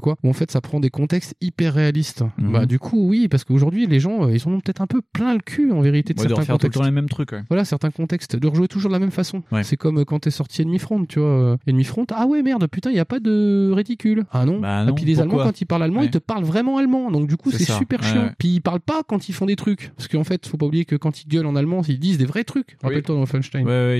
quoi. Où en fait, ça prend des contextes hyper réalistes. Mhm. Bah, du coup, oui, parce qu'aujourd'hui, les gens, euh, ils en ont peut-être un peu plein le cul en vérité de de certains le contextes. les mêmes trucs. ouais. Voilà, certains contextes, de rejouer toujours de la même façon. C'est comme quand t'es sorti Enemy Front, tu vois. Euh, Enemy Front, ah ouais, merde, putain, il y a pas de réticule. Ah non. Bah Et non, puis les Allemands, quand ils parlent allemand, Ouais. ils te parlent vraiment allemand. Donc du coup, C'est super Ouais, chiant. ouais. Puis ils parlent pas quand ils font des trucs. Parce qu'en fait, faut pas oublier que quand ils gueulent en allemand, ils disent des vrais trucs. Oui. Rappelle-toi dans Wolfenstein. Ouais, ouais,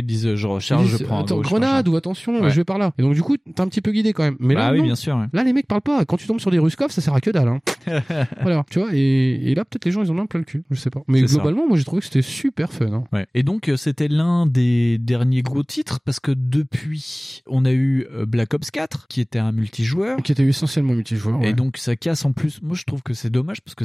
ils disent euh, je recharge, Ils je disent, prends attends, gauche, grenade ou attention, je vais par là. Et donc du coup, t'es un petit peu guidé quand même. Mais bah là, oui, non. bien sûr. Là, les mecs parlent pas. Quand tu tombes sur des Ruskov, ça sert à que dalle. Hein. voilà, tu vois. Et, et là, peut-être les gens, ils en ont plein le cul. Je sais pas. Mais ça. globalement, moi, j'ai trouvé que c'était super fun. hein. Et donc euh, c'était l'un des derniers gros titres parce que depuis on a eu euh, Black Ops 4 qui était un multijoueur. Qui était essentiellement multijoueur. Et ouais. donc ça casse en plus. Moi je trouve que c'est dommage parce que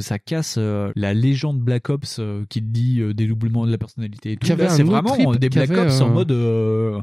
ça casse euh, la légende Black Ops euh, qui dit euh, dédoublement de la personnalité et tout. Là, c'est vraiment trip, des Black avait, Ops en mode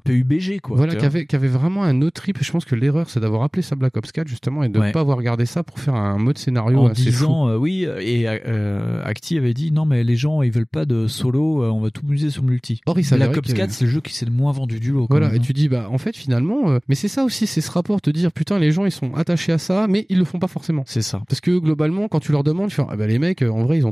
PUBG quoi. Voilà, qui avait, qui avait vraiment un autre trip. Je pense que l'erreur, c'est d'avoir appelé ça Black Ops 4, justement, et de ne Ouais. pas avoir gardé ça pour faire un mode scénario en assez disant oui et Acti avait dit non mais les gens ils veulent pas de solo on va tout muser sur multi Or, il Black Ops que- 4 c'est le jeu qui s'est le moins vendu du lot Voilà, même, et hein. tu dis, bah, en fait, finalement, euh, mais c'est ça aussi, c'est ce rapport, te dire, putain, les gens, ils sont attachés à ça, mais ils le font pas forcément. c'est ça Parce que globalement, quand tu leur demandes, tu fais, ah bah les mecs, euh, en vrai, ils ont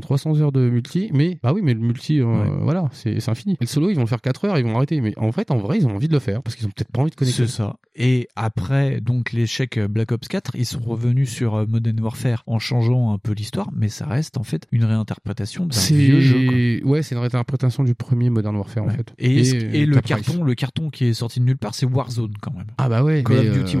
300 heures de multi, mais bah oui, mais le multi, euh, Ouais. voilà, c'est infini. Et le solo, ils vont le faire 4 heures, ils vont arrêter. Mais en fait, en vrai, ils ont envie de le faire parce qu'ils ont peut-être pas envie de connecter. C'est ça. Et après donc l'échec Black Ops 4, ils sont revenus sur Modern Warfare en changeant un peu l'histoire, mais ça reste en fait une réinterprétation d'un vieux jeu. quoi. Ouais, c'est une réinterprétation du premier Modern Warfare en fait. Et, et le carton, le carton qui est sorti de nulle part, c'est Warzone quand même. Ah bah ouais. Call of Duty euh,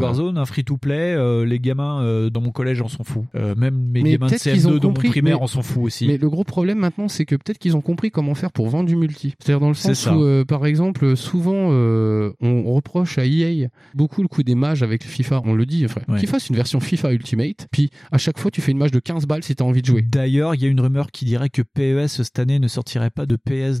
Warzone, un free-to-play, euh, les gamins euh, dans mon collège en foutent. Euh, même mes Mais gamins de peut-être qu'ils ont CM2 dans mon primaire mais- en s'en foutent aussi. Mais le gros problème maintenant, c'est que peut-être qu'ils ont compris comment faire pour vendre du multi. C'est-à-dire dans le sens où, euh, par exemple, souvent euh, on reproche à EA beaucoup le coup des mages avec FIFA. On le dit, frère. Ouais. FIFA c'est une version FIFA Ultimate. Puis à chaque fois, tu fais une mage de 15 balles si t'as envie de jouer. D'ailleurs, il y a une rumeur qui dirait que PES cette année ne sortirait pas de PS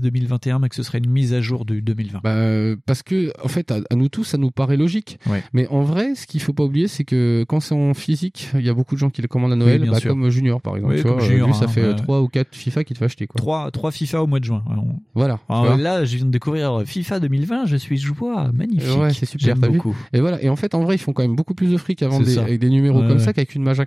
2021, mais que ce serait une mise à jour du 2020. Bah, parce que en fait, à, à nous tous, ça nous paraît logique. Ouais. Mais en vrai, ce qu'il faut pas oublier, c'est que quand c'est en physique, il y a beaucoup de gens qui le commandent à Noël, bah, comme Junior par exemple. Oui, tu vois, Junior, lui, ça hein, fait ouais. 3 ou 4 FIFA qu'il te fait acheter. Quoi. Trois, trois FIFA au mois de juin. Alors, Voilà. alors vois. là, je viens de découvrir FIFA 2020, je suis joie, magnifique. Ouais, c'est super. Beaucoup. Et voilà. Et en fait, en vrai, ils font quand même beaucoup plus de fric C'est des, avec des numéros comme ça qu'avec une mage à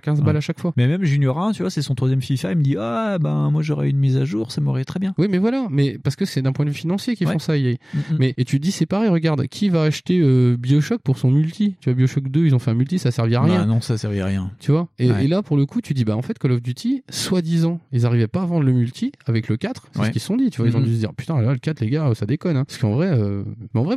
15 balles à chaque fois. Mais même Junior 1, tu vois, c'est son troisième FIFA, il me dit Ah, ben moi j'aurais une mise à jour, ça m'aurait très bien. Oui, mais voilà. Mais parce que c'est d'un point de vue financier qu'ils font ça. Mm, mm. Mais et tu dis c'est pareil. Regarde, qui va acheter euh, Bioshock pour son multi Tu vois, Bioshock 2, ils ont fait un multi, ça servait à rien. Bah non, ça servait à rien. Tu vois et, Ouais. et là, pour le coup, tu dis, bah en fait, Call of Duty, soi-disant, ils arrivaient pas à vendre le multi avec le 4. C'est Ouais. ce qu'ils se sont dit, tu vois. Ils ont Mhm. dû se dire, putain, là, le 4, les gars, ça déconne. Hein. Parce qu'en vrai, euh, mais en vrai,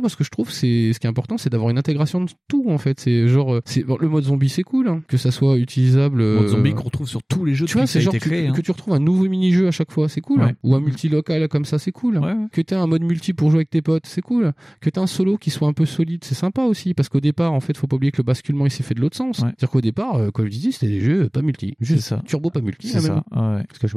moi, ce que je trouve, c'est ce qui est important, c'est d'avoir une intégration de tout, en fait. C'est genre, euh, c'est bon, le mode zombie, c'est cool, hein, que ça soit utilisable. Le mode euh, zombie qu'on retrouve sur tous les jeux tu vois, c'est genre que, hein. que tu retrouves un nouveau mini-jeu à chaque fois, c'est cool. Ouais. hein. Ou un multi-local comme ça, c'est cool. Que tu un mode multi pour jouer avec tes potes, c'est cool. Que tu un solo qui soit un peu solide, c'est sympa aussi. Parce qu'au départ, en fait, faut pas oublier que le basculement, il s'est fait de l'autre sens. Ouais. C'est-à-dire qu'au départ, euh, Call of Duty, c'était des jeux pas multi. Juste ça. turbo pas multi. C'est ça. ouais. Parce que je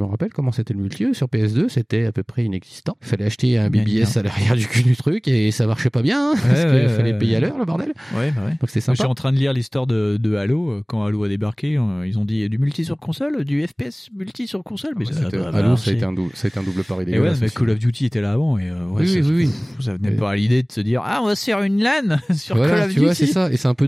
me rappelle comment c'était le multi sur PS2, c'était à peu près inexistant. Il fallait acheter un BBS à l'arrière du cul du truc et ça marchait pas bien. hein, parce qu'il fallait payer à l'heure, le bordel. Ouais, bah ouais. Donc c'est Moi, Je sympa. suis en train de lire l'histoire de, de Halo. euh, Quand Halo a débarqué, euh, ils ont dit du multi sur console, du FPS multi sur console. Mais ça a C'était- pas Halo, ça a, été un double, ça a été un double pari dégueulasse mais. Call of Duty était là avant. Et euh, Oui, ça, oui, oui, ça venait pas à l'idée de se dire Ah, on va se faire une LAN sur Voilà, Call of tu Duty. vois, c'est ça. Et c'est un peu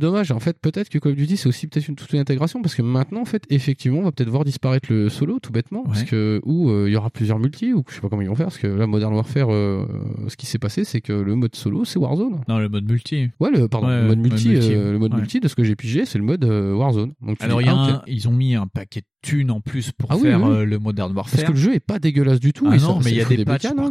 dommage. En fait, peut-être que Call of Duty, c'est aussi peut-être une toute une intégration parce que maintenant, en fait, effectivement, on va peut-être voir disparaître le solo, tout bêtement, parce que ou euh, il y aura plusieurs multi, ou je sais pas comment ils vont faire, parce que là, Modern Warfare, euh, ce qui s'est passé, c'est que le mode solo, c'est Warzone. Non, le mode multi. Ouais, le pardon, Ouais, le mode mode multi, multi, euh, le mode ouais. multi de ce que j'ai pigé, c'est le mode euh, Warzone. Donc tu Alors, dis, il y a ah, ils ont mis un paquet de thunes en plus pour Ah oui, faire oui, oui. euh, le Modern Warfare. Parce que le jeu est pas dégueulasse du tout. Ah et non, ça- mais il y a fout des patchs. bécanes, Par hein.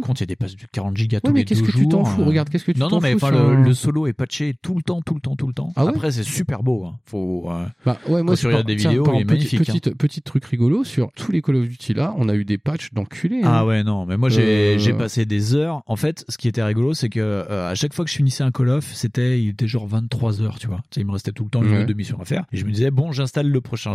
contre, il y a des patchs de 40 gigas tous mais les qu'est-ce deux que tu t'en jours, fous euh. Regarde, qu'est-ce que tu Non, t'en non, mais fous enfin, sur le, solo est patché tout le temps, tout le temps, tout le temps. Ah ouais Après, c'est super beau. hein. Faut. euh, Bah ouais, moi regardes des tiens, vidéos, il est magnifique, Petit, petit, petit truc rigolo sur tous les Call of Duty là, on a eu des patchs d'enculés. hein. Ah ouais non mais moi j'ai Euh, j'ai passé des heures en fait ce qui était rigolo c'est que à chaque fois que je finissais un Call of c'était il était genre 23 heures tu vois il me restait tout le temps une missions à faire et je me disais bon j'installe le prochain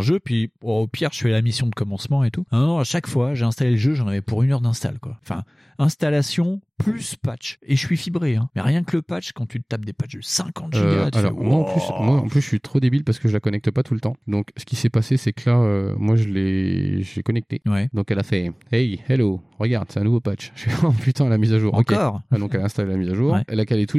jeu puis oh, au pire je la mission de commencement et tout. Non, non à chaque fois j'ai installé le jeu j'en avais pour une heure d'install quoi. Enfin installation plus patch. Et je suis fibré, hein. Mais rien que le patch, quand tu te tapes des patchs de 50 gigas, Euh, tu alors fais, moi en plus, wow. moi en plus je suis trop débile parce que je la connecte pas tout le temps. Donc ce qui s'est passé c'est que là euh, moi je l'ai j'ai connecté. Donc elle a fait hey hello regarde c'est un nouveau patch. Je fais oh putain la mise à jour. Encore Ah, donc elle a installé la mise à jour. Ouais. Elle a calé tous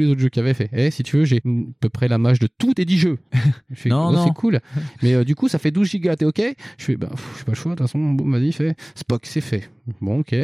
les autres jeux qu'il y avait fait. Eh si tu veux j'ai à peu près la mage de tous tes 10 jeux. Je fais, Non, oh, non. c'est cool. Mais euh, du coup ça fait 12 gigas t'es ok? Je fais bah pff, j'ai pas le choix de toute façon bon vas-y fais Spock c'est fait. Bon ok.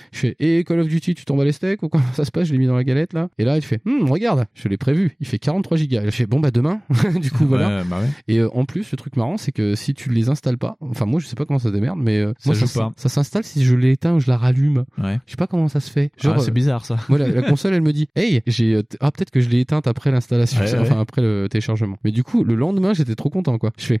Je fais et Call of Duty tu tombes à les steaks ou quoi ça se passe je l'ai mis dans la galette là. Et là il fait Hum, regarde je l'ai prévu il fait 43 gigas. Je fais bon bah demain du coup voilà. Ouais, bah ouais. Et euh, en plus, le truc marrant, c'est que si tu les installes pas, enfin moi je sais pas comment ça démerde, mais euh, Ça moi, joue ça, pas. ça s'installe si je l'éteins ou je la rallume. Ouais. Je sais pas comment ça se fait. Ah, c'est euh, bizarre, ça. Moi la, console, elle me dit, hey, j'ai ah peut-être que je l'ai éteinte après l'installation, enfin après le téléchargement. Mais du coup, le lendemain, j'étais trop content quoi. Je fais,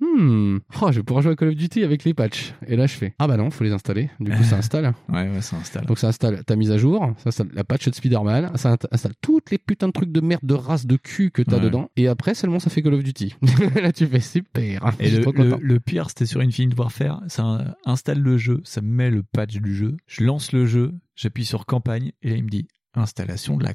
hmm, oh, je vais pouvoir jouer à Call of Duty avec les patchs. Et là, je fais, ah bah non, faut les installer. Du coup, ça installe. Ouais, ouais, ça installe. Donc ça installe ta mise à jour, ça installe la patch de Spider-Man, ça installe toutes les putains de trucs de merde de race de cul que t'as Ouais. dedans. Et après seulement ça fait Call of Duty. là tu fais super. Et Je suis le, le, pire, c'était sur Infinite Warfare. Ça installe le jeu, ça me met le patch du jeu. Je lance le jeu, j'appuie sur campagne, et là, il me dit installation de la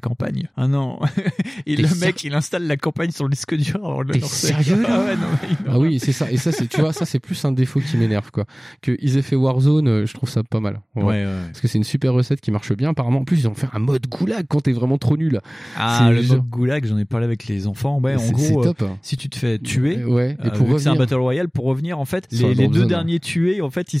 campagne. Ah non. et le mec, il installe la campagne sur le disque dur avant de le lancer. sérieux là Ah ouais, non, Ah oui, c'est ça. Et ça, c'est, tu vois, ça, c'est plus un défaut qui m'énerve, quoi. Que ils aient fait Warzone, euh, je trouve ça pas mal. Ouais, ouais. Parce que c'est une super recette qui marche bien. Apparemment, en plus, ils ont fait un mode goulag quand t'es vraiment trop nul. Ah, le genre- mode goulag, j'en ai parlé avec les enfants. Ouais, en C'est- gros, c'est euh, top. si tu te fais tuer, ouais, et euh, pour que c'est un revenir- battle royale, pour revenir, en fait, les, les deux zone. derniers tués, en fait, ils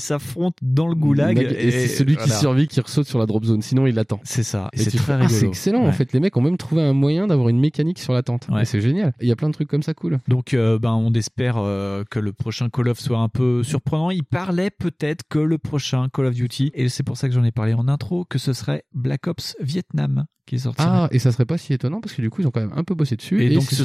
s'affrontent dans le goulag. Et, c'est celui qui survit qui ressaute sur la drop zone. Sinon, il l'attend. C'est ça. Et très ah, c'est excellent en Ouais. fait. Les mecs ont même trouvé un moyen d'avoir une mécanique sur l'attente. Ouais. Et c'est génial. Il y a plein de trucs comme ça cool. Donc, euh, ben, on espère euh, que le prochain Call of soit un peu surprenant. Il parlait peut-être que le prochain Call of Duty, et c'est pour ça que j'en ai parlé en intro, que ce serait Black Ops Vietnam qui sortirait. Ah, et ça serait pas si étonnant parce que du coup, ils ont quand même un peu bossé dessus. Et, donc ce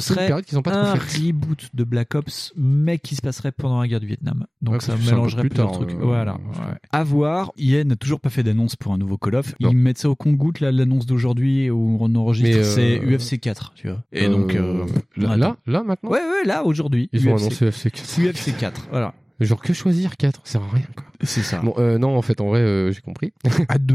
serait période qu'ils ont pas un trop fait. reboot de Black Ops, mais qui se passerait pendant la guerre du Vietnam. Donc Ouais, ça mélangerait plus plusieurs tard, trucs. euh, voilà. ouais. ouais. À voir. EA n'a toujours pas fait d'annonce pour un nouveau Call of. Non. Ils mettent ça au compte-goutte là, l'annonce d'aujourd'hui où on enregistre. Euh, C'est UFC 4, tu vois. Et Euh, donc euh, là, on là, là, maintenant? Ouais, ouais, là aujourd'hui. Ils ont UFC. annoncé UFC 4. UFC 4. Voilà. Genre que choisir 4, ça sert à rien quoi. C'est ça. Bon, euh, non, en fait, en vrai, euh, j'ai compris. Hâte de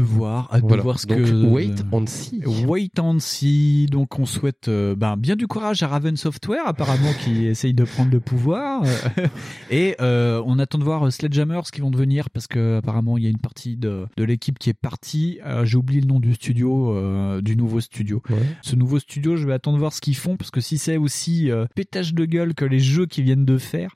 voir, hâte Voilà. de voir ce Donc, que. wait and see. Wait and see. Donc, on souhaite euh, ben, bien du courage à Raven Software, apparemment, qui essaye de prendre le pouvoir. Et on attend de voir Sledgehammer, ce qu'ils vont devenir, parce que apparemment, il y a une partie de, de l'équipe qui est partie. J'ai oublié le nom du studio, du nouveau studio. Ce nouveau studio, je vais attendre de voir ce qu'ils font, parce que si c'est aussi pétage de gueule que les jeux qu'ils viennent de faire,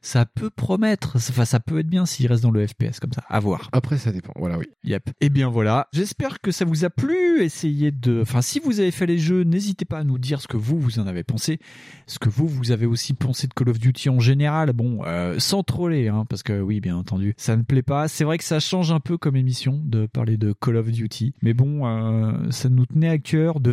ça peut promettre. Enfin, ça peut être bien s'ils restent dans le FPS comme ça. À voir. Après, ça dépend. Voilà, oui. Yep. Et bien voilà. J'espère que ça vous a plu. Essayez de. Enfin, si vous avez fait les jeux, n'hésitez pas à nous dire ce que vous vous en avez pensé, ce que vous vous avez aussi pensé de Call of Duty en général. Bon, euh, sans troller, hein, parce que oui, bien entendu, ça ne plaît pas. C'est vrai que ça change un peu comme émission de parler de Call of Duty, mais bon, euh, ça nous tenait à cœur de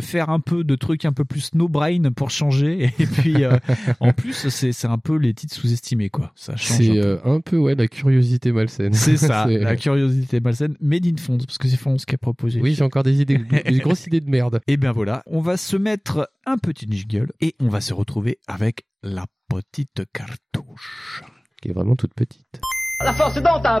faire un peu de trucs un peu plus no brain pour changer. Et puis, euh, en plus, c'est un peu les titres sous-estimés, quoi. Ça change. un C'est peu. un peu, ouais, la curiosité malsaine. C'est ça, la curiosité malsaine, made in Fonds, parce que c'est Fonds qui a proposé. Oui, j'ai encore des idées, des grosses idées de merde. Et bien voilà, on va se mettre un petit jingle et on va se retrouver avec la petite cartouche. Qui est vraiment toute petite. La force est dans ta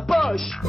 poche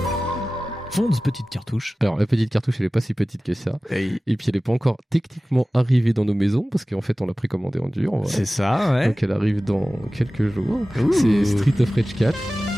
Fonds, petite cartouche. Alors, la petite cartouche, elle est pas si petite que ça. Et puis, elle est pas encore techniquement arrivée dans nos maisons, parce qu'en fait, on l'a précommandée en dur. C'est ça, ouais. Donc, elle arrive dans quelques jours. C'est Street of Rage 4.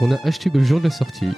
Qu'on a acheté le jour de la sortie.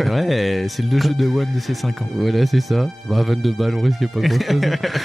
ouais, c'est le jeu de One de ses 5 ans. Voilà, c'est ça. Bah, 22 balles, on risque pas grand chose.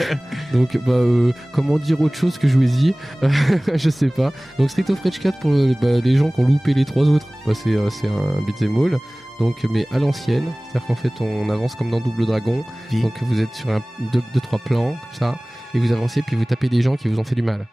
Donc, bah, euh, comment dire autre chose que jouez-y Je sais pas. Donc, Street of Rage 4 pour euh, bah, les gens qui ont loupé les trois autres, bah, c'est euh, c'est un beat'em all. Donc, mais à l'ancienne, c'est-à-dire qu'en fait, on avance comme dans Double Dragon. Donc, vous êtes sur un, deux, deux, trois plans, comme ça, et vous avancez, puis vous tapez des gens qui vous ont fait du mal.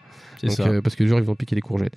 Donc, ça. euh, parce que genre ils vont piquer les courgettes.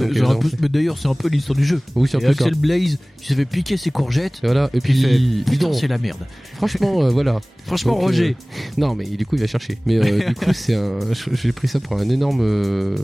Euh, un peu- mais d'ailleurs, c'est un peu l'histoire du jeu. Oui, c'est un peu Axel. Blaze, il s'est fait piquer ses courgettes. Et voilà, et puis il Putain, c'est la merde. Franchement, euh, voilà. Franchement, Donc, euh, Roger. non, mais du coup, il va chercher. Mais euh, du coup, c'est un. J'ai pris ça pour un énorme euh,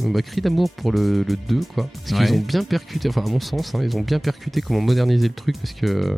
bah, cri d'amour pour le, le 2, quoi. Parce qu'ils ont bien percuté, enfin, à mon sens, hein, ils ont bien percuté comment moderniser le truc parce que.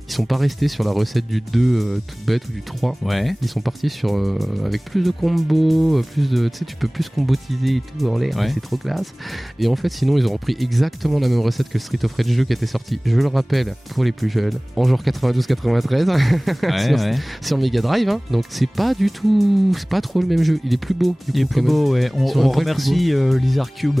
Ils sont pas restés sur la recette du 2 euh, toute bête ou du 3. Ouais. Ils sont partis sur euh, avec plus de combos, euh, plus de tu sais tu peux plus combotiser et tout en l'air, Ouais. c'est trop classe. Et en fait, sinon ils ont repris exactement la même recette que le Street of Rage 2 qui était sorti. Je le rappelle pour les plus jeunes, en genre 92-93 sur, ouais. sur Mega Drive. hein. Donc c'est pas du tout, c'est pas trop le même jeu. Il est plus beau. Du Il est plus beau, ouais. On, remercie euh, Lizard Cube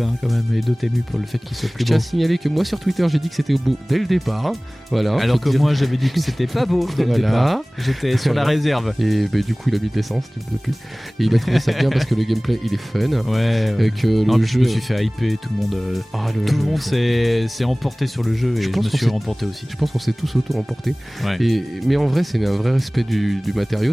hein, quand même et Dotemu pour le fait qu'il soit Je plus tiens beau. à signaler que moi sur Twitter j'ai dit que c'était beau dès le départ. hein. Voilà. Alors que dire- moi j'avais dit que c'était pas beau dès le départ. J'étais sur la réserve. Et bah, du coup, il a mis de l'essence depuis. Et il a trouvé ça bien parce que le gameplay il est fun. Ouais. Et que le jeu. Je me suis fait hyper, tout le monde, euh, Ah, le tout le monde s'est emporté sur le jeu et je, me suis remporté aussi. Je pense qu'on s'est tous auto-emportés. Ouais. Et, mais en vrai, c'est un vrai respect du, du matériau.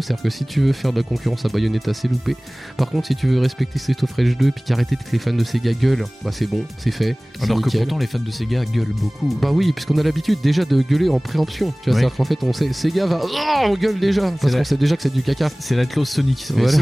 C'est-à-dire que si tu veux faire de la concurrence à Bayonetta, c'est loupé. Par contre, si tu veux respecter Street of Rage 2 puis qu'arrêter que les fans de Sega gueulent, bah c'est bon, c'est fait. Alors que pourtant les fans de Sega gueulent beaucoup. Bah oui, puisqu'on a l'habitude déjà de gueuler en préemption. Tu vois, c'est-à-dire qu'en fait, on sait, Sega va. Oh, on gueule déjà Parce qu'on sait déjà que c'est du caca. C'est la clause Sonic. Voilà.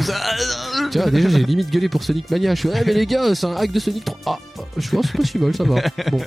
Tu vois, déjà, j'ai limite gueulé pour Sonic Mania. Je suis, ouais, mais les gars, c'est un hack de Sonic 3. Ah, je suis, oh, c'est possible, ça va. Bon,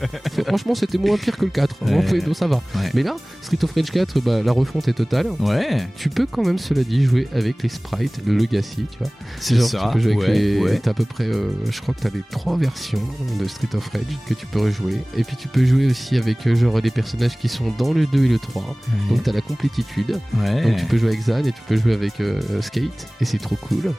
franchement, c'était moins pire que le 4. Ouais. On fait- donc ça va. Ouais. Mais là, Street of Rage 4, bah, la refonte est totale. Ouais. Tu peux quand même, cela dit, jouer avec les sprites, le Legacy, tu vois. C'est ça, Tu peux jouer avec les. ouais. T'as à peu près, euh, je crois que t'as les trois versions de Street of Rage que tu peux rejouer. Et puis tu peux jouer aussi avec euh, genre des personnages qui sont dans le 2 et le 3. Donc t'as la complétitude. Ouais. Donc tu peux jouer avec Zan et tu peux jouer avec euh, Skate. Et c'est trop cool.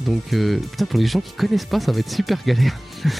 Donc euh, putain, pour les gens qui connaissent pas, ça va être super galère.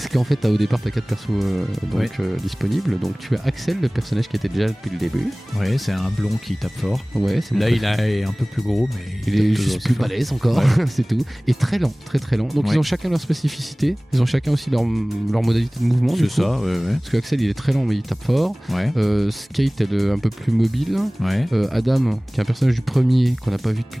Parce qu'en fait, t'as au départ, t'as quatre persos euh, donc, euh, disponibles. Donc tu as Axel, le personnage qui était déjà là depuis le début. Ouais, c'est un blond qui tape fort. Ouais, c'est Là, il a- est un peu plus gros, mais Il tape est juste plus fort. balèze encore, Ouais. c'est tout. Et très lent, très très lent. Donc Ouais. ils ont chacun leur spécificité. Ils ont chacun aussi leur, leur modalité de mouvement. C'est ça, ouais, ouais. Parce que Axel il est très lent mais il tape fort. Ouais. Euh, Skate elle est un peu plus mobile. Ouais. Euh, Adam qui est un personnage du premier qu'on n'a pas vu depuis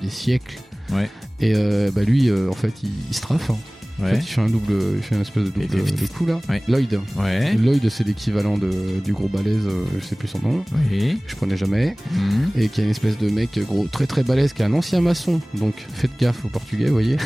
des siècles. Ouais. Et euh, bah lui en fait il, il strafe. hein. En fait, il fait un double, il fait un espèce de double de coup là. Ouais. Lloyd. Ouais. Lloyd c'est l'équivalent de, du gros balèze, euh, je sais plus son nom. Oui. Je prenais jamais. Mhm. Et qui est une espèce de mec gros, très très balèze, qui est un ancien maçon. Donc faites gaffe aux Portugais, vous voyez.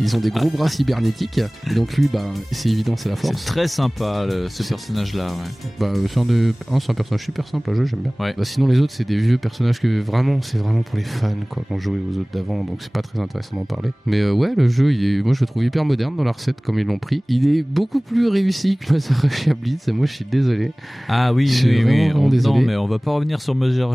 Ils ont des gros bras cybernétiques. Et donc lui, bah, c'est évident, c'est la C'est force. très sympa le- ce personnage-là. Ouais. Bah, c'est un, de... un, c'est un personnage super simple à jouer, j'aime bien. Ouais. Bah, sinon, les autres, c'est des vieux personnages que vraiment, c'est vraiment pour les fans, quoi, qu'on jouait aux autres d'avant, donc c'est pas très intéressant d'en parler. Mais euh, ouais, le jeu, il est... moi, je le trouve hyper moderne dans la recette, comme ils l'ont pris. Il est beaucoup plus réussi que Mazar Blitz, et moi, je suis désolé. Ah oui, Je suis oui, oui. vraiment, On-. Non, mais on va pas revenir sur Measure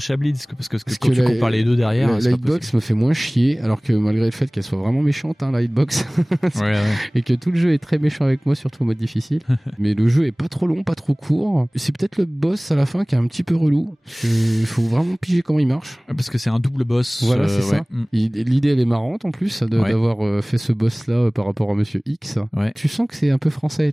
Chablis parce que, parce que Parce quand que tu la- compares les deux derrière, La, c'est la hitbox me fait moins chier, alors que malgré le fait qu'elle soit vraiment méchante, hein, la hitbox, Ouais, ouais. et que tout le jeu est très méchant avec moi, surtout en mode difficile. Mais le jeu est pas trop long, pas trop court. C'est peut-être le boss à la fin qui est un petit peu relou. Il faut vraiment piger comment il marche. Parce que c'est un double boss. Voilà, euh, c'est ouais. ça. Mm. L'idée, elle est marrante en plus d'avoir euh, fait ce boss-là euh, par rapport à Monsieur X. Ouais. Tu sens que c'est un peu français,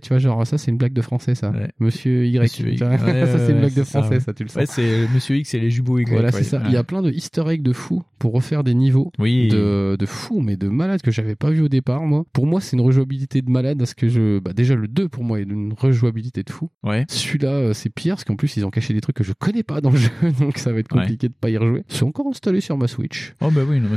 tu vois, genre ça, c'est une blague de français, ça. Monsieur Y. Monsieur ça, c'est une blague de ça, français, ça, tu le sens. Ouais, c'est Monsieur X et les jumeaux Y. Voilà, c'est ça. Il y a plein de easter eggs de fous pour refaire des niveaux Oui. de, de fous, mais de malades que j'avais pas vu au départ, moi. Pour moi, c'est une rejouabilité de malade parce que je, bah, déjà le 2 pour moi est d'une rejouabilité de fou. Ouais. Celui-là, euh, c'est pire parce qu'en plus, ils ont caché des trucs que je connais pas dans le jeu, donc ça va être compliqué de pas y rejouer. C'est encore installé sur ma Switch. Oh bah oui, non, mais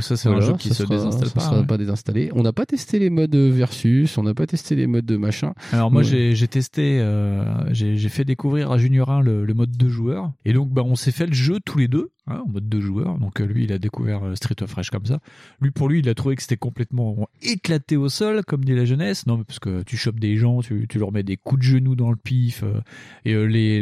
ça c'est un Voilà, jeu qui se sera- désinstalle ça pas. sera ouais. pas désinstallé. On n'a pas testé les modes versus, on n'a pas testé les modes de machin. Alors moi j'ai testé, euh, j'ai fait découvrir à Junior 1 le, le mode deux joueurs et donc bah on s'est fait le jeu tous les deux hein, en mode deux joueurs. Donc euh, lui il a découvert euh, Street of Rage comme ça. Lui pour lui il a trouvé que c'était complètement éclaté au sol comme dit la jeunesse. Non mais parce que tu chopes des gens, tu, tu leur mets des coups de genoux dans le pif euh, et euh, les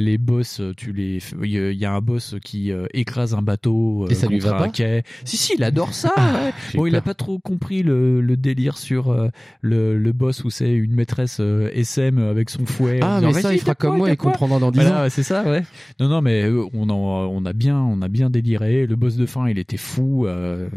les boss euh, tu les il y a- un boss qui euh, écrase un bateau euh, Et ça lui va un pas quai. Si si il adore ça. Ah, ouais. Bon il a pas trop compris le, le délire sur euh, le, le boss où c'est une maîtresse euh, SM avec son fouet. Ah, mais ça, il fera comme moi, il tape-moi. comprendra dans 10 Voilà, ans. c'est ça, ouais. Non, non, mais euh, on, en- on a bien, on a bien déliré. Le boss de fin, il était fou. euh,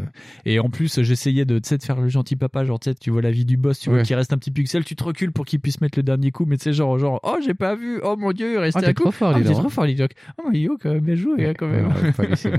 et en plus, j'essayais de, de faire le gentil papa, genre, tu vois la vie du boss, tu vois Ouais. qu'il reste un petit pixel, tu te recules pour qu'il puisse mettre le dernier coup, mais tu sais, genre, genre, oh, j'ai pas vu, oh mon dieu, il restait Ah, un coup. trop fort, ah, t'es trop fort, Lidioc. Oh, mais yo, quand même, bien joué, hein, quand même. Ouais, ouais, pas laisser, ouais.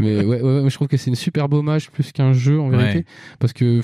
mais ouais, je trouve que c'est une super hommage plus qu'un jeu en vérité. Parce que.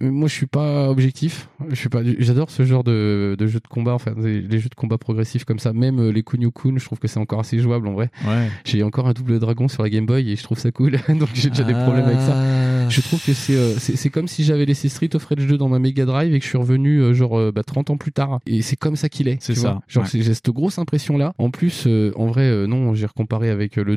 Moi, je suis pas objectif. Je suis pas. J'adore ce genre de, de jeux de combat. Enfin, les, les jeux de combat progressifs comme ça. Même euh, les Kunio Kun, je trouve que c'est encore assez jouable en vrai. Ouais. J'ai encore un double dragon sur la Game Boy et je trouve ça cool. Donc j'ai déjà des problèmes avec ça. Ah. Je trouve que c'est euh, c'est comme si j'avais laissé Street of Rage 2 dans ma Mega Drive et que je suis revenu euh, genre euh, bah, 30 ans plus tard. Et c'est comme ça qu'il est. C'est ça, vois. Genre ouais. j'ai cette grosse impression là. En plus, euh, en vrai, non, j'ai recomparé avec le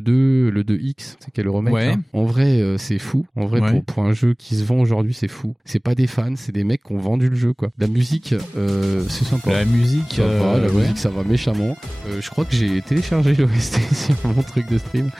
2, le 2X, c'est quel remake. Ouais. En vrai, c'est fou. En vrai, pour, pour un jeu qui se vend aujourd'hui, c'est fou. C'est pas des fans, c'est des mecs qui ont vendu le jeu quoi. La musique, euh, c'est sympa. La musique, ça va, euh, la ouais. musique ça va méchamment. Euh, je crois que j'ai téléchargé l'OST sur mon truc de stream,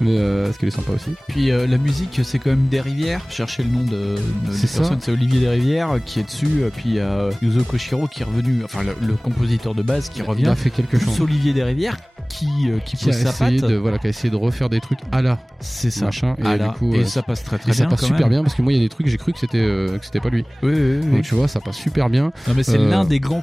mais euh, parce qu'elle est sympa aussi. Puis euh, la musique, c'est quand même des rivières. Cherchez le nom de, de C'est des ça. personnes, c'est Olivier Desrivières qui est dessus. euh, Puis il y a Yuzo Koshiro qui est revenu, enfin le, le compositeur de base qui revient. Il a fait quelque chose. Olivier Desrivières qui, euh, qui, qui a sa essayé patte. de voilà qui a essayé de refaire des trucs à la C'est ça. machin et À du coup Et euh, ça passe très, très et ça bien, passe quand super même. bien parce que moi il y a des trucs j'ai cru que c'était euh, que c'était pas lui Oui, oui, oui. donc tu vois ça passe super bien Non mais c'est Euh, l'un des grands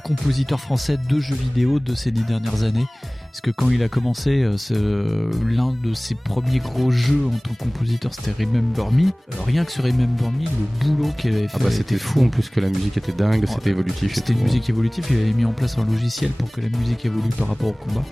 compositeurs français de jeux vidéo de ces dix dernières années. Parce que quand il a commencé, euh, l'un de ses premiers gros jeux en tant que compositeur, c'était Remember Me. Euh, rien que sur Remember Me, le boulot qu'il avait fait. ah bah c'était était fou en plus que la musique était dingue Ouais. c'était évolutif C'était une musique évolutive, il avait mis en place un logiciel pour que la musique évolue par rapport au combat.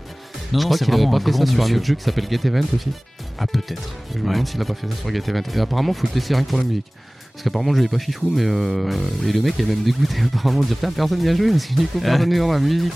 Non, je non, crois qu'il avait vraiment pas fait ça sur un autre jeu qui s'appelle Get Event aussi Ah peut-être. je me demande s'il a pas fait ça sur Get Event et apparemment faut le tester rien que pour la musique parce qu'apparemment jeu est pas fifou mais euh, et le mec est même dégoûté apparemment de dire putain personne n'y a joué parce qu'il n'y a personne dans la musique.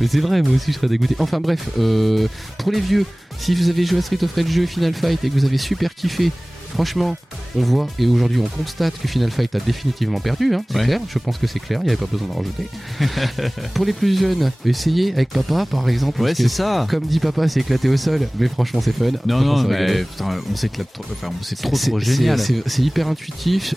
Mais c'est vrai moi aussi je serais dégoûté. Enfin bref euh, pour les vieux si vous avez joué à Street of Rage 2 Final Fight et que vous avez super kiffé Franchement, on voit et aujourd'hui on constate que Final Fight a définitivement perdu, hein, c'est Ouais. clair. Je pense que c'est clair, il n'y avait pas besoin d'en rajouter. Pour les plus jeunes, essayez avec papa par exemple. Ouais, c'est ça. Comme dit papa, c'est éclaté au sol, mais franchement c'est fun. Non, non, c'est mais putain, on s'éclate trop, enfin, c'est trop, trop c'est- génial. C'est hyper intuitif,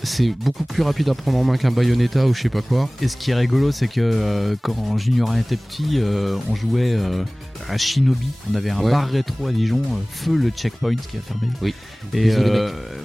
c'est beaucoup plus rapide à prendre en main qu'un Bayonetta ou je sais pas quoi. Et ce qui est rigolo, c'est que euh, quand Junior était petit, euh, on jouait euh, à Shinobi. On avait un Ouais. bar rétro à Dijon, euh, feu le checkpoint qui a fermé. Oui. Et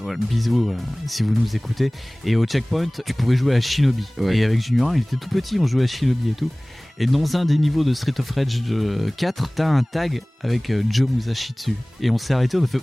voilà, bisous euh, si vous nous écoutez. Et au checkpoint, tu pouvais jouer à Shinobi. Ouais. Et avec Junior, il était tout petit, on jouait à Shinobi et tout. Et dans un des niveaux de Street of Rage euh, 4, t'as un tag avec euh, Joe Musashi dessus. Et on s'est arrêté, on a fait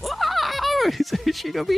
Shinobi,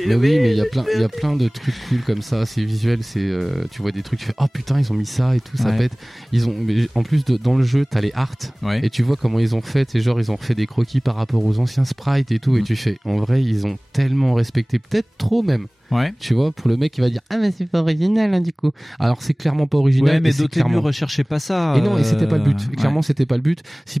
Mais oui, mais il y a plein, il y a plein de trucs cool comme ça. C'est visuel, c'est, euh, tu vois des trucs, tu fais, oh putain, ils ont mis ça et tout, ça Ouais. pète. Ils ont, mais en plus de, dans le jeu, t'as les art Ouais. et tu vois comment ils ont fait. C'est genre, ils ont refait des croquis par rapport aux anciens sprites et tout, Mm. et tu fais, en vrai, ils ont tellement respecté, peut-être trop même. Ouais. Tu vois, pour le mec qui va dire, ah mais c'est pas original, hein, du coup. Alors c'est clairement pas original. Ouais, mais Dotemu clairement- recherchait pas ça. et non, et c'était pas le but. euh, Clairement, ouais. c'était pas le but. Si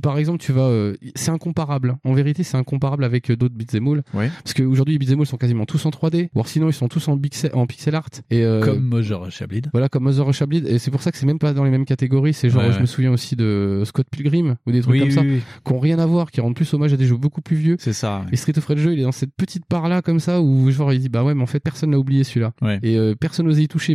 par exemple tu vas, euh, c'est incomparable. En vérité, c'est incomparable avec euh, d'autres beat'em all. Ouais. Parce qu'aujourd'hui, les beat'em all sont quasiment tous en 3D. Ou sinon, ils sont tous en pixel, en pixel art. Et euh, Comme Mother Russia Bleed. voilà, comme Mother Russia Bleed. Et c'est pour ça que c'est même pas dans les mêmes catégories. C'est genre, je me souviens aussi de Scott Pilgrim ou des trucs Oui, comme oui, ça, oui. qui ont rien à voir, qui rendent plus hommage à des jeux beaucoup plus vieux. C'est ça. Et Street of Rage 2, il est dans cette petite part là comme ça où genre il dit bah ouais mais en fait personne n'a oublié celui-là. Ouais. Et euh, personne n'osait y toucher,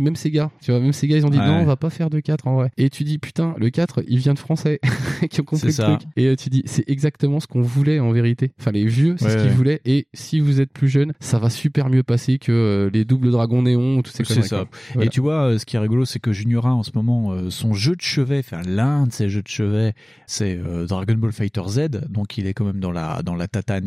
même Sega. Tu vois, même Sega ils ont dit Ouais. non on va pas faire de 4 en vrai. Et tu dis putain le 4 il vient de français qui ont compris le ça. truc. Et euh, tu dis c'est exactement ce qu'on voulait en vérité. Enfin les vieux c'est Ouais, ce qu'ils voulaient et si vous êtes plus jeune ça va super mieux passer que euh, les doubles dragons néons ou tout ces C'est ça. Voilà. Et tu vois, ce qui est rigolo, c'est que Junior 1 en ce moment, son jeu de chevet, enfin l'un de ses jeux de chevet, c'est Dragon Ball Fighter Z, donc il est quand même dans la dans la tatane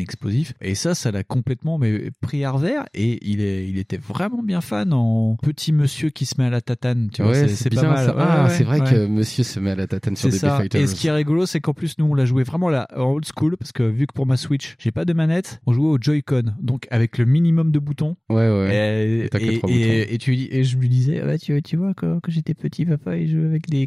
explosif. Et ça, ça l'a complètement mais pris à revers. Et il est, il était vraiment bien fan en petit monsieur qui se met à la tatane. Tu vois, Ouais, c'est- pas mal. ah, ouais, c'est vrai ouais. que monsieur se met à la tatane sur des ça. Fighters. Et ce qui est rigolo, c'est qu'en plus, nous, on l'a joué vraiment là, en old school, parce que vu que pour ma Switch, j'ai pas de manette, on jouait au Joy-Con, donc avec le minimum de boutons. Ouais, ouais. Et, Et tu dis, et je lui disais, ah tu, tu vois, quand, quand j'étais petit, papa, il jouait avec des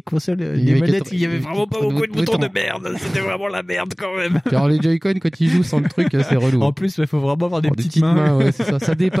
consoles, euh, Il des manettes, il y avait vraiment pas beaucoup de boutons de merde. C'était vraiment la merde quand même. Alors les Joy-Con quand ils jouent sans le truc c'est relou. En plus, il faut vraiment avoir des petites, mains.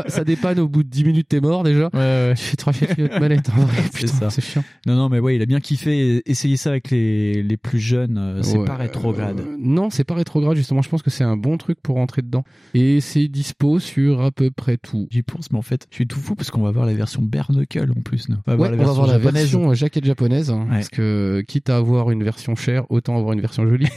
ça dépanne au bout de 10 minutes, t'es mort déjà. Ouais, ouais. Tu fais trois chiffres de manette. en vrai. C'est Putain, ça. c'est chiant. Non, non, mais ouais, il a bien kiffé. Essayer ça avec les, les plus jeunes, euh, c'est Ouais, pas rétrograde. euh, non, c'est pas rétrograde, justement. Je pense que c'est un bon truc pour rentrer dedans. Et c'est dispo sur à peu près tout. J'y pense, mais en fait, je suis tout fou parce qu'on va voir la version bare knuckle en plus. on va voir la version euh, jaquette japonaise. hein, Ouais. Parce que quitte à avoir une version chère, autant avoir une version jolie.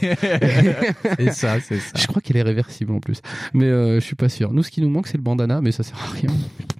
c'est ça, c'est ça. Je crois qu'elle est réversible en plus. Mais euh, je suis pas sûr. Nous, ce qui nous manque, c'est le bandana, mais ça sert à rien.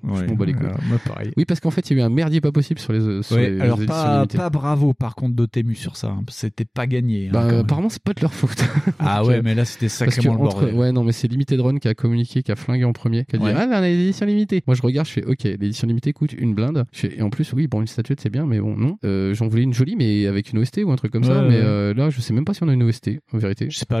Je m'en bats les couilles. euh, moi, pareil. Oui, parce qu'en fait, il y a eu un merdier pas possible sur les, sur Ouais, les, alors les pas, bravo par contre Dotemu sur ça, hein. c'était pas gagné. hein, Bah, apparemment, c'est pas de leur faute. Ah ouais, mais là c'était sacrément le entre- bordel. Ouais, non, mais c'est Limited Run qui a communiqué, qui a flingué en premier, qui a dit Ouais. Ah, là, on a les éditions limitées. Moi, je regarde, je fais Ok, l'édition limitée coûte une blinde. Je fais, et en plus, oui, bon, une statuette, c'est bien, mais bon, non. Euh, J'en voulais une jolie, mais avec une OST ou un truc comme ça. Ouais, Mais ouais. euh, là, je sais même pas si on a une OST, en vérité. Je sais pas,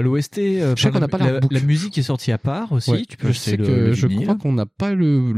l'OST, euh, Je sais qu'on n'a pas la, l'artbook. la musique est sortie à part aussi, Ouais, tu peux je sais que je crois qu'on n'a pas le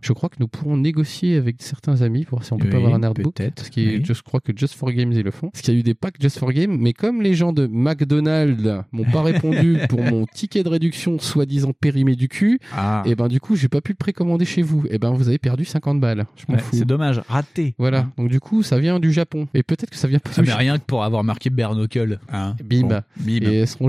Je crois que nous pourrons négocier avec certains amis pour voir si on peut Oui, pas avoir un artbook. peut-être, Parce oui. je crois que Just for Games ils le font. Parce qu'il y a eu des packs Just for Games, mais comme les gens de McDonald's m'ont pas répondu pour mon ticket de réduction soi-disant périmé du cul, Ah. et ben du coup j'ai pas pu le précommander chez vous. Et ben vous avez perdu 50 balles. Je m'en Ouais, fous. c'est dommage, raté. Voilà. Donc du coup ça vient du Japon. Et peut-être que ça vient pas Ah, du mais rien que pour avoir marqué Bernocle. Hein. Bim. Bon, bim. Et elles seront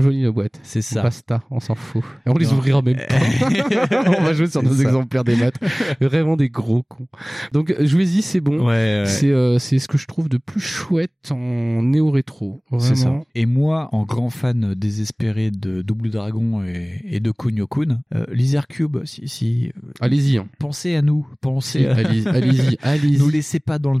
jolies nos boîtes. C'est ça. Basta, on s'en fout. Et on les ouvrira même pas. on va jouer sur nos ça. exemplaires des maths. Vraiment des gros cons. Donc jouez-y, c'est bon. Ouais, ouais. C'est euh, c'est ce que je trouve de plus chouette en néo-rétro. C'est ça. Et moi, en grand fan désespéré de Double Dragon et, et de Kunio-kun, euh, Lizard Cube, si, si euh, Allez-y. hein. pensez à nous, pensez à... allez-y, allez-y, allez-y. Nous laissez pas dans le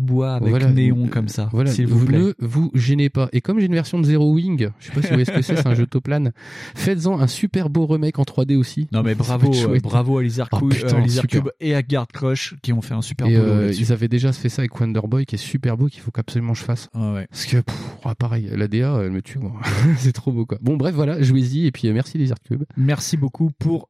bois avec Voilà. néon comme ça, Voilà, s'il vous plaît. ne vous gênez pas. Et comme j'ai une version de Zero Wing, je sais pas si vous voyez ce que c'est, c'est un jeu Toplan. Faites-en un super beau remake en 3D aussi. Non mais bravo, euh, bravo à Lizard, Oh, Cou- putain, euh, Lizard. Cube et à Guard Crush qui ont fait un super Et boulot euh, ils avaient déjà fait ça avec Wonder Boy qui est super beau qu'il faut qu'absolument je fasse. Ouais. Parce que pff, ah, pareil, la DA elle me tue moi. c'est trop beau quoi. Bon bref voilà, jouez-y et puis euh, merci les Cube. Merci beaucoup pour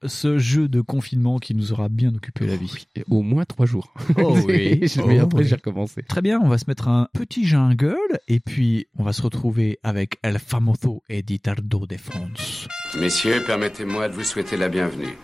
ce jeu de confinement qui nous aura bien occupé la vie. Et au moins trois jours. Oh oui. Je vais Oh après oui. j'ai recommencé. Très bien, on va se mettre un petit jungle et puis on va se retrouver avec El Famoso Editardo de France. Messieurs, permettez-moi de vous souhaiter la bienvenue.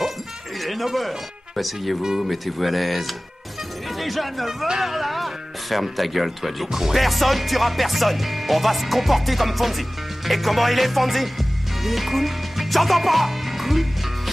Oh, il est 9h Asseyez-vous, mettez-vous à l'aise. Il est déjà 9h là Ferme ta gueule, toi, du con. Personne tuera personne On va se comporter comme Fonzie Et comment il est, Fonzie? Il est cool J'entends pas Cool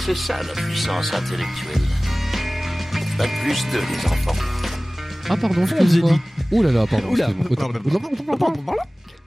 C'est ça la puissance intellectuelle. Pas plus de les enfants. Ah pardon, Fonds excuse-moi. Edit. Ouh là là, pardon. Oula.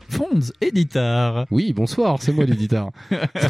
Fonds Editar. Oui, bonsoir, c'est moi l'éditeur.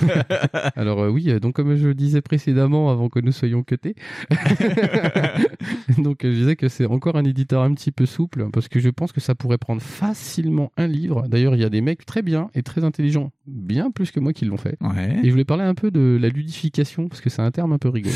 Alors euh, oui, euh, donc comme je le disais précédemment avant que nous soyons cutés, donc euh, je disais que c'est encore un éditeur un petit peu souple parce que je pense que ça pourrait prendre facilement un livre. D'ailleurs, il y a des mecs très bien et très intelligents, bien plus que moi qui l'ont fait. Ouais. Et je voulais parler un peu de la ludification parce que c'est un terme un peu rigolo.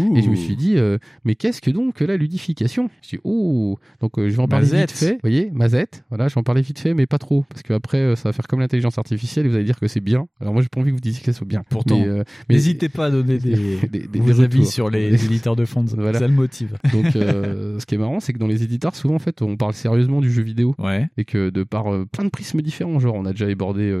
Et je me suis dit, euh, mais qu'est-ce que donc la ludification? Je dis, oh, donc euh, je vais en parler Mazette. vite fait. Vous voyez, mazette. Voilà, je vais en parler vite fait, mais pas trop, parce qu'après euh, ça va faire comme l'intelligence artificielle et vous allez dire que c'est bien. Alors moi, j'ai pas envie que vous disiez que ça soit bien. Pourtant, Mais, euh, mais- n'hésitez pas à donner des, des- des- vos des avis sur les éditeurs de fonds. Voilà. Ça le motive. Donc, euh, ce qui est marrant, c'est que dans les éditeurs, souvent, en fait, on parle sérieusement du jeu vidéo. Ouais. Et que de par euh, plein de prismes différents, genre, on a déjà abordé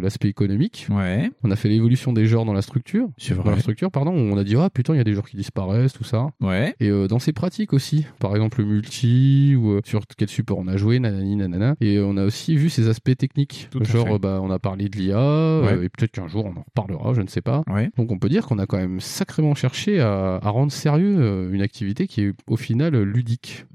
l'aspect économique. Ouais. On a fait l'évolution des genres dans la structure. C'est Dans la structure, pardon, on a dit, ah putain, il y a des genres qui disparaissent, tout ça. Ouais. Et dans ces pratiques aussi, par exemple le multi ou sur quel support on a joué, nanani nanana. Et on a aussi vu ces aspects techniques. Tout Genre, bah, on a parlé de l'IA, euh, et peut-être qu'un jour on en reparlera, je ne sais pas. Ouais. Donc on peut dire qu'on a quand même sacrément cherché à, à rendre sérieux euh, une activité qui est au final ludique,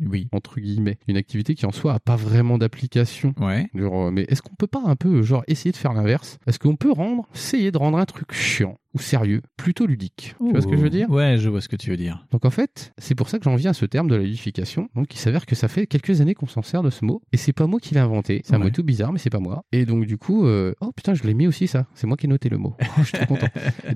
Oui. entre guillemets. Une activité qui en soi a pas vraiment d'application. Ouais. Genre, euh, mais est-ce qu'on peut pas un peu genre essayer de faire l'inverse? Est-ce qu'on peut rendre, essayer de rendre un truc chiant? Ou sérieux plutôt ludique Tu vois ce que je veux dire? Ouais, je vois ce que tu veux dire. donc en fait, c'est pour ça que j'en viens à ce terme de la ludification. Donc il s'avère que ça fait quelques années qu'on s'en sert de ce mot. Et c'est pas moi qui l'ai inventé. C'est un Ouais. mot tout bizarre, mais c'est pas moi. Et donc du coup, euh, oh putain, je l'ai mis aussi ça. C'est moi qui ai noté le mot. Oh, je suis trop content. Et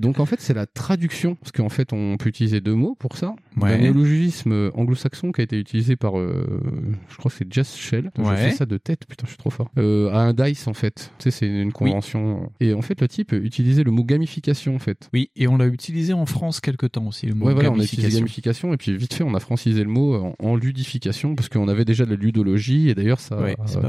donc en fait, c'est la traduction. Parce qu'en fait, on peut utiliser deux mots pour ça. Ouais. Un néologisme anglo-saxon qui a été utilisé par, euh, je crois que c'est Jess Shell. Ouais. Je fais ça de tête, putain, je suis trop fort. Euh, à un DICE en fait. Tu sais, c'est une convention. Et en fait, le type utilisait le mot gamification fait. Oui, et on l'a utilisé en France quelque temps aussi, le mot Ouais, voilà, on a utilisé gamification. et puis vite fait, on a francisé le mot en, en ludification parce qu'on avait déjà de la ludologie et d'ailleurs, ça Ouais, a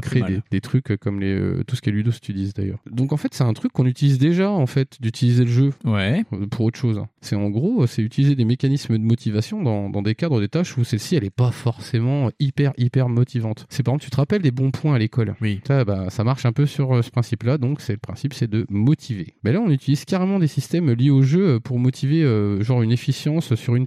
créé des, des trucs comme les, euh, tout ce qui est ludo utilise d'ailleurs. Donc en fait, c'est un truc qu'on utilise déjà en fait, d'utiliser le jeu Ouais. euh, pour autre chose. C'est en gros, c'est utiliser des mécanismes de motivation dans, dans des cadres, des tâches où celle-ci, elle est pas forcément hyper, hyper motivante. C'est par exemple, tu te rappelles des bons points à l'école? Oui. Ça, bah, ça marche un peu sur euh, ce principe-là, donc c'est le principe, c'est de motiver. Mais là, on utilise carrément des systèmes systèmes liés au jeu pour motiver euh, genre une efficience sur une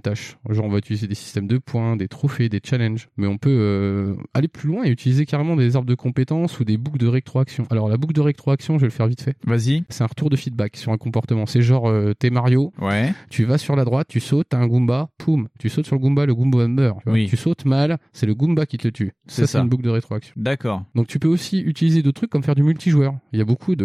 tâche. Genre on va utiliser des systèmes de points, des trophées, des challenges, mais on peut euh, aller plus loin et utiliser carrément des arbres de compétences ou des boucles de rétroaction. Alors la boucle de rétroaction, je vais le faire vite fait. Vas-y. C'est un retour de feedback sur un comportement. C'est genre euh, t'es Mario, Ouais. tu vas sur la droite, tu sautes, t'as un Goomba, poum, tu sautes sur le Goomba, le Goomba meurt. Tu, vois. Oui. Tu sautes mal, c'est le Goomba qui te tue. C'est Ça, ça. c'est une boucle de rétroaction. D'accord. Donc tu peux aussi utiliser d'autres trucs comme faire du multijoueur. Il y a beaucoup de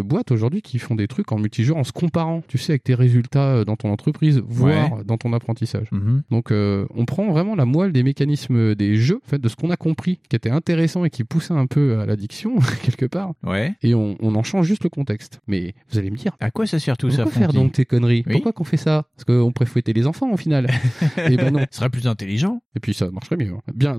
boîtes aujourd'hui qui font des trucs en multijoueur en se comparant, tu sais, avec tes résultats euh, dans ton entreprise, voire dans ton apprentissage. Mhm. Donc euh, on prend vraiment la moelle des mécanismes des jeux, en fait, de ce qu'on a compris, qui était intéressant et qui poussait un peu à l'addiction quelque part, Ouais. et on, on en change juste le contexte. Mais vous allez me dire, À quoi ça sert tout ça pourquoi faire donc tes conneries Oui. Pourquoi qu'on fait ça Parce qu'on pourrait fouetter les enfants au final. et ben non. Ce serait plus intelligent. Et puis ça marcherait mieux. hein. Bien,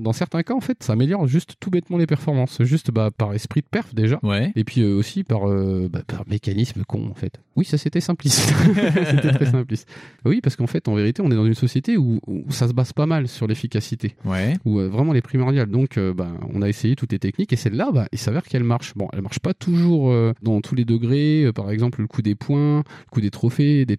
dans certains cas, en fait, ça améliore juste tout bêtement les performances, juste bah, par esprit de perf déjà, Ouais. et puis euh, aussi par, euh, bah, par mécanisme con en fait. Oui, ça c'était simpliste. c'était très simpliste. Oui, parce qu'en fait, en vérité, on est dans une société où, où ça se base pas mal sur l'efficacité, Ouais. où euh, vraiment les primordiales. Donc, euh, bah, on a essayé toutes les techniques et celle-là, bah, il s'avère qu'elle marche. Bon, elle marche pas toujours euh, dans tous les degrés. Par exemple, le coup des points, le coup des trophées, des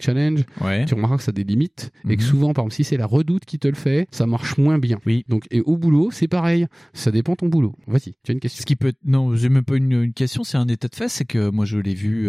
challenges. Ouais. Tu remarqueras que ça a des limites et que Mhm. souvent, par exemple, si c'est la redoute qui te le fait, ça marche moins bien. Oui. Donc, et au boulot, c'est pareil. Ça dépend ton boulot. Vas-y, tu as une question. Ce qui peut non, j'ai même pas une, une question, c'est un état de fait, c'est que moi je l'ai vu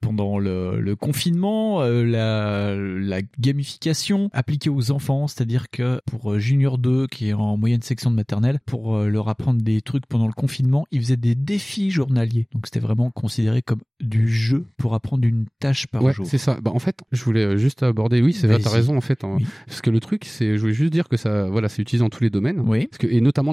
pendant le, le confinement, la, la gamification appliquée aux enfants, c'est-à-dire que pour euh, Junior 2 qui est en moyenne section de maternelle, pour euh, leur apprendre des trucs pendant le confinement, ils faisaient des défis journaliers. Donc c'était vraiment considéré comme du jeu pour apprendre une tâche par Ouais, jour. c'est ça. Bah, en fait, je voulais euh, juste aborder. Oui, c'est vrai, t'as raison en fait. hein. Oui. Parce que le truc, c'est, je voulais juste dire que ça, voilà, c'est utilisé dans tous les domaines. Oui. Parce que, et notamment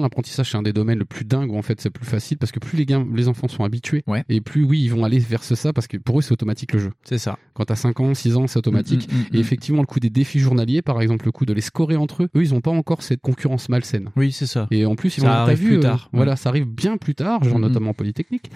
l'apprentissage, c'est un des domaines le plus dingue où en fait c'est plus facile parce que plus les les enfants sont habitués Ouais. et plus oui, ils vont aller vers ça parce que pour eux c'est automatique le jeu. C'est ça. Quand t'as 5 ans, 6 ans, c'est automatique. Mm, mm, mm, et effectivement, le coup des défis journaliers, par exemple, le coup de les scorer entre eux, eux, ils ont pas encore cette concurrence malsaine. Oui, c'est ça. Et en plus, ils Ça arrive vu, plus euh, tard. Voilà, ça arrive bien plus tard, genre notamment en Polytechnique.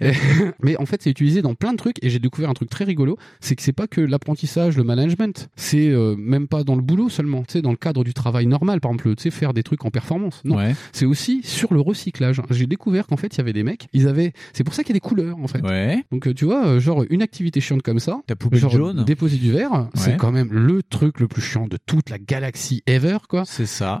Et- mais en fait, c'est utilisé dans plein de trucs. Et j'ai découvert un truc très rigolo, c'est que c'est pas que l'apprentissage, le management. C'est euh, même pas dans le boulot seulement. Tu sais, dans le cadre du travail normal, par exemple, tu sais, faire des trucs en performance. Non, Ouais. c'est aussi sur le recyclage. J'ai découvert qu'en fait, il y avait des mecs, ils avaient. C'est pour ça qu'il y a des couleurs, en fait. Ouais. Donc, euh, tu vois, genre une activité chiante comme ça. Ta poubelle genre jaune. Déposer du verre, c'est quand même le truc le plus chiant de toute la galaxie ever, quoi. C'est ça.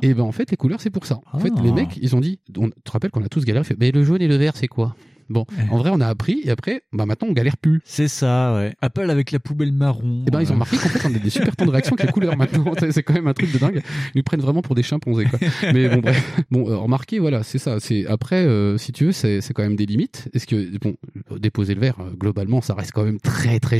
Et ben en fait, les couleurs, c'est pour ça. En fait, Ah. les mecs, ils ont dit, on, tu te rappelles qu'on a tous galéré, fait, mais le jaune et le vert, c'est quoi? Bon, en vrai, on a appris, et après, bah maintenant, on galère plus. C'est ça, ouais. Apple avec la poubelle marron. Et ben, ils ont euh, remarqué qu'en fait, on a des super temps de réaction avec les couleurs maintenant. C'est- quand même un truc de dingue. Ils nous prennent vraiment pour des chimpanzés, quoi. Mais bon, bref. Bon, euh, remarquez, voilà, c'est ça. C'est après, euh, si tu veux, c'est c'est quand même des limites. Est-ce que, bon, déposer le verre, euh, globalement, ça reste quand même très très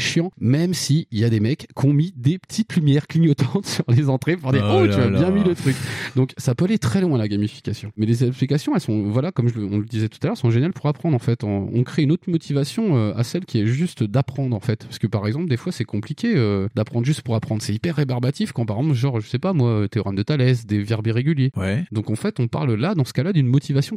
chiant. Même si il y a des mecs qui ont mis des petites lumières clignotantes sur les entrées pour dire, Oh oh, tu as bien là. mis le truc. Donc, ça peut aller très loin la gamification. Mais les applications, elles sont, voilà, comme je, on le disait tout à l'heure, sont géniales pour apprendre en fait. On, on crée une autre motivation euh, à celle qui est juste d'apprendre en fait. Parce que par exemple, des fois, c'est compliqué euh, d'apprendre juste pour apprendre. C'est hyper rébarbatif quand par exemple, genre, je sais pas moi, euh, théorème de Thalès, des verbes irréguliers. Ouais. Donc en fait, on parle là, dans ce cas-là, d'une motivation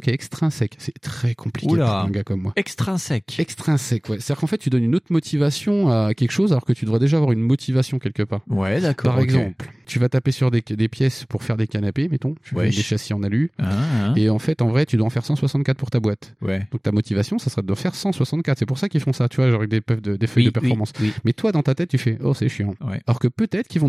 qui est extrinsèque. C'est très compliqué Oula. pour un gars comme moi. Extrinsèque. Extrinsèque, ouais. C'est-à-dire qu'en fait, tu donnes une autre motivation à quelque chose alors que tu devrais déjà avoir une motivation quelque part. Ouais, d'accord. Par exemple, tu vas taper sur des, des pièces pour faire des canapés, mettons, tu fais des châssis en alu. Ah, ah. Et en fait, en vrai, tu dois en faire 164 pour ta boîte. Ouais. Donc ta motivation, ça serait de faire 164. C'est pour ça qu'ils font ça, tu vois, genre avec des, puffs de, des feuilles Oui, de performance. oui, oui. Mais toi, dans ta tête, tu fais, oh, c'est chiant. Ouais. Alors que peut-être qu'ils vont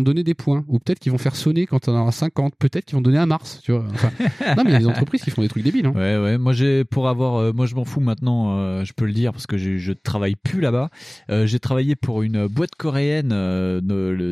donner des points, ou peut-être qu'ils vont faire sonner quand t'en auras 50, peut-être qu'ils vont donner un Mars, tu vois. Enfin, non, mais il y a des entreprises qui font des trucs débiles. Hein. Ouais, ouais. Moi, j'ai pour avoir, euh, moi, je m'en fous maintenant. euh, je peux le dire parce que je travaille plus là-bas. Euh, j'ai travaillé pour une boîte coréenne de,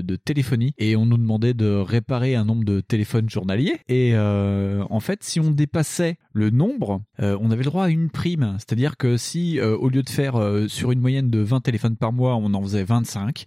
de téléphonie et on nous demandait de réparer un nombre de téléphones journaliers. Et en fait, si on dépassait le nombre, on avait le droit à une prime. C'est-à-dire que si euh, au lieu de faire euh, sur une moyenne de 20 téléphones par mois, on en faisait 25,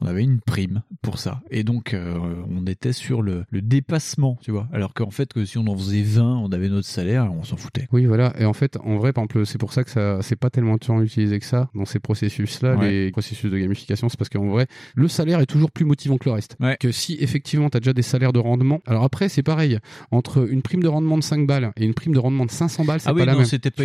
on avait une prime pour ça. Et donc, euh, on était sur le, le dépassement, tu vois. Alors qu'en fait, que si on en faisait 20, on avait notre salaire, on s'en foutait. Oui, voilà. Et en fait, en vrai, par exemple, c'est pour ça que ça, c'est pas tellement tant utilisé que ça dans ces processus-là, Ouais. les processus de gamification. C'est parce qu'en vrai, le salaire est toujours plus motivant que le reste. Que si effectivement tu as déjà des salaires de rendement. Alors après, c'est pareil. Entre une prime de rendement de 5 balles et une prime de rendement de 500 balles, c'est Ah pas oui, la non, même. c'était pas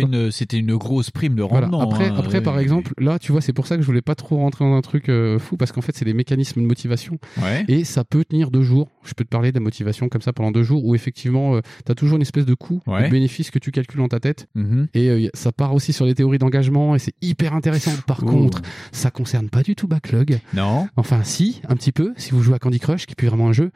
une, c'était une grosse grosse prime de Voilà. rendement. Après, hein, après ouais. par exemple, là, tu vois, c'est pour ça que je voulais pas trop rentrer dans un truc euh, fou parce qu'en fait, c'est des mécanismes de motivation Ouais. et ça peut tenir deux jours. Je peux te parler de la motivation comme ça pendant deux jours où effectivement, tu as toujours une espèce de coût, de bénéfice que tu calcules dans ta tête. Mhm. Et euh, ça part aussi sur les théories d'engagement et c'est hyper intéressant. Par contre, ça concerne pas du tout Backlog. Non. Enfin, si, un petit peu, si vous jouez à Candy Crush, qui est plus vraiment un jeu.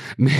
Mais,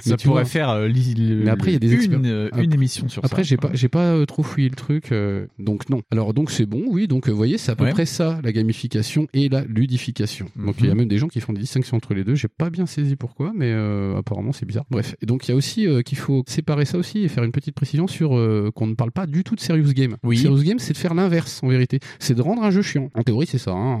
Ça mais pourrait vois, faire euh, le- mais après, il y a des une, euh, une émission sur Après, ça. j'ai pas, j'ai pas euh, trop fouillé le truc, euh, donc non. Alors donc c'est bon, oui. Donc euh, vous voyez, c'est à peu Ouais. près ça, la gamification et la ludification. Donc il y a Mhm. même des gens qui font des distinctions entre les deux. J'ai pas bien saisi pourquoi, mais euh, apparemment c'est bizarre. Bref. Et donc il y a aussi euh, qu'il faut séparer ça aussi et faire une petite précision sur euh, qu'on ne parle pas du tout de serious game. Oui. Serious game, c'est de faire l'inverse en vérité. C'est de rendre un jeu chiant. En théorie, c'est ça. Hein.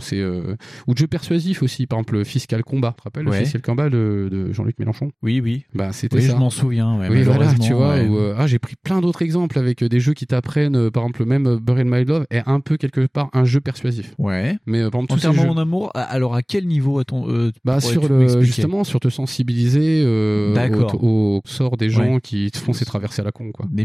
C'est ou de jeu persuasif aussi. Par exemple, Fiscal Combat. Tu te rappelles Ouais. le Fiscal Combat de, de Jean-Luc Mélenchon? Oui, oui. Bah c'était Oui, ça. je m'en souviens. ouais, Oui, voilà, tu vois, où, ah, j'ai pris plein d'autres exemples avec des jeux qui t'apprennent, par exemple, même Buried My Love est un peu quelque part un jeu persuasif. Ouais. Mais euh, par exemple, ces Entièrement jeux- en amour. Alors, à quel niveau a-on euh, bah, sur le, justement, sur te sensibiliser euh, D'accord. au, au sort des gens Ouais. qui te font ces traversées à la con, quoi. Des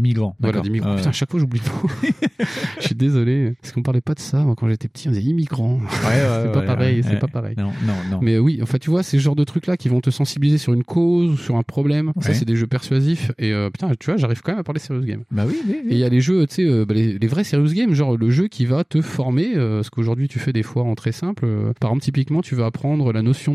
migrants. Voilà, des migrants. Ouais. Putain, à chaque fois, j'oublie mot. Je suis désolé. Parce qu'on parlait pas de ça. Moi, quand j'étais petit, on disait immigrants. Ouais, ouais, c'est pas ouais, pareil, ouais. c'est pas pareil. Non, non, non. Mais euh, oui, enfin, tu vois, c'est ce genre de trucs-là qui vont te sensibiliser sur une cause ou sur un problème. Ça, c'est des jeux persuasifs. Et euh, putain, tu vois, j'arrive quand même à parler serious game. Bah oui, oui, oui. Et il y a les jeux, tu sais, euh, bah, les, les vrais serious games, genre le jeu qui va te former, euh, ce qu'aujourd'hui tu fais des fois en très simple. euh, par exemple, typiquement, tu vas apprendre la notion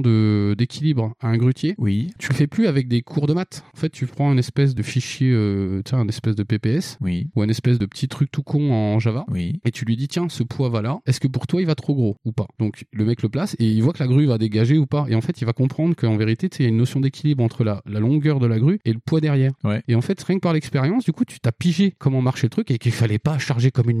de d'équilibre à un grutier. Oui. Tu le fais plus avec des cours de maths. En fait, tu prends une espèce de fichier, euh, tu sais, un espèce de PPS. Oui. Ou un espèce de petit truc tout con en Java. Oui. Et tu lui dis, tiens, ce poids va là. Est-ce que pour toi, il va trop gros ou pas? Donc, le mec le place et il voit que la grue va dégager ou pas. Et en fait, il va comprendre qu'en vérité, il y a une notion d'équilibre entre la, la longueur de la grue et le poids derrière. Ouais. Et en fait, rien que par l'expérience, du coup, tu t'as pigé comment marchait le truc et qu'il fallait pas charger comme une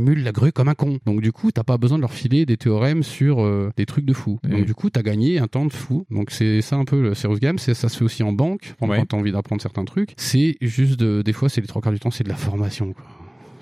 mule la grue comme un con. Donc, du coup, t'as pas besoin de leur filer des théorèmes sur euh, des trucs de fou. Donc, du coup, t'as gagné un temps de fou. Donc, c'est ça un peu le serious game. C'est, ça se fait aussi en banque quand Ouais. t'as envie d'apprendre certains trucs. C'est juste, de- des fois, c'est les trois quarts du temps, c'est de la formation, quoi.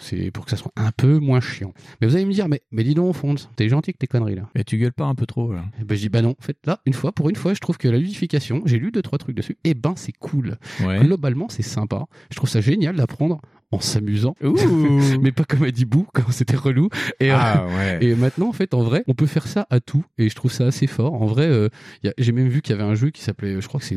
C'est pour que ça soit un peu moins chiant. Mais vous allez me dire, mais, mais dis donc, Fonds, t'es gentil que tes conneries là. Et tu gueules pas un peu trop, là. Et ben, je dis, bah non, en fait, là, une fois, pour une fois, je trouve que la ludification, j'ai lu deux, trois trucs dessus, et ben, c'est cool. Ouais. Globalement, c'est sympa. Je trouve ça génial d'apprendre en s'amusant. mais pas comme a dit Bou quand c'était relou. Et, euh, Ah, ouais. et maintenant, en fait, en vrai, on peut faire ça à tout. Et je trouve ça assez fort. En vrai, euh, il y j'ai même vu qu'il y avait un jeu qui s'appelait, je crois que c'est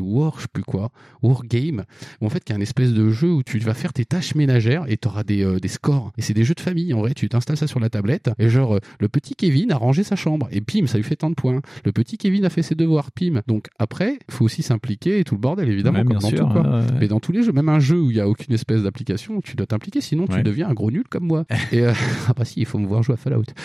War, je sais plus quoi, War Game. Où en fait, qui est un espèce de jeu où tu vas faire tes tâches ménagères et tu auras des, euh, des scores. Et c'est des jeux de famille. En vrai, tu t'installes ça sur la tablette. Et genre, le petit Kevin a rangé sa chambre. Et pim, ça lui fait tant de points. Le petit Kevin a fait ses devoirs. Pim. Donc après, il faut aussi s'impliquer et tout le bordel, évidemment, Ouais, comme dans sûr, tout. Quoi. ouais, ouais. Mais dans tous les jeux, même un jeu où il y a aucune espèce d'application, tu dois t'impliquer, sinon tu Ouais. deviens un gros nul comme moi. et euh, ah bah si, il faut me voir jouer à Fallout.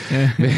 Mais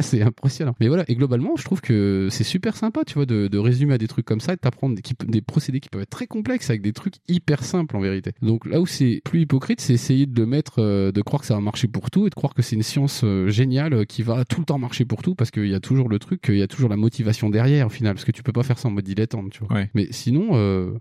c'est impressionnant. Mais voilà, et globalement, je trouve que c'est super sympa, tu vois, de, de résumer à des trucs comme ça et de t'apprendre des, des procédés qui peuvent être très complexes avec des trucs hyper simples en vérité. Donc là où c'est plus hypocrite, c'est essayer de le mettre, euh, de croire que ça va marcher pour tout et de croire que c'est une science euh, géniale euh, qui va tout le temps marcher pour tout parce qu'il y a toujours le truc, il y a toujours la motivation derrière au final, parce que tu peux pas faire ça en mode dilettante, tu vois. Ouais. Mais sinon,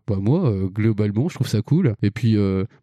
bah moi, globalement, je trouve ça cool. Et puis,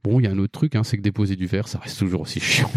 bon, il y a un autre truc, hein, c'est que déposer du verre, ça reste toujours aussi chiant.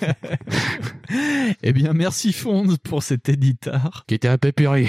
Eh bien, merci Fonds pour cet éditeur. Qui était un peu puré.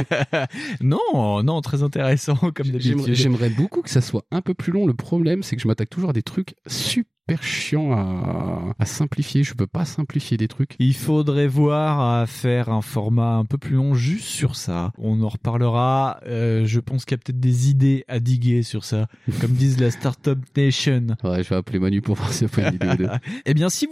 non, non, très intéressant comme d'habitude. j'aimerais beaucoup que ça soit un peu plus long. Le problème, c'est que je m'attaque toujours à des trucs super chiants à, à simplifier. Je peux pas simplifier des trucs. Il faudrait voir à faire un format un peu plus long juste sur ça. On en reparlera. Euh, je pense qu'il y a peut-être des idées à diguer sur ça. Comme disent la Startup Nation. Ouais, je vais appeler Manu pour voir a pas une idée. Eh bien, si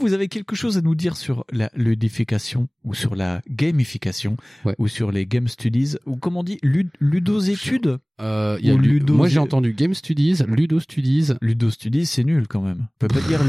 vous avez quelque chose à nous dire sur la ludification ou sur la gamification ou sur les game studies ou comment on dit lud ludos études Euh, y a ludo- Moi, j'ai entendu Game Studies, Ludo Studies. Ludo Studies, c'est nul quand même. Peut dire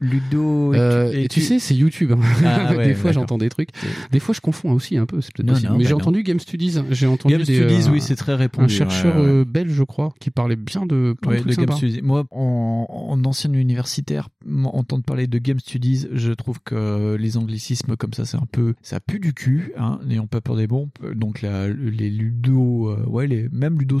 ludo Euh, et tu sais, c'est YouTube. hein. Ah ouais, des fois, j'entends des trucs. Des fois, je confonds aussi un peu. C'est peut-être Non, possible. non, Mais bah j'ai non. entendu Game Studies. J'ai entendu Game des, Studies, euh, oui, c'est très répandu, Un chercheur ouais, ouais. euh, belge, je crois, qui parlait bien de plein Ouais, de de trucs Game. Studies. Moi, en, en ancien universitaire, entendre parler de Game Studies, je trouve que les anglicismes comme ça, c'est un peu, ça pue du cul, hein, n'ayons pas peur des bons. Donc la, les ludo, euh, ouais, les même ludo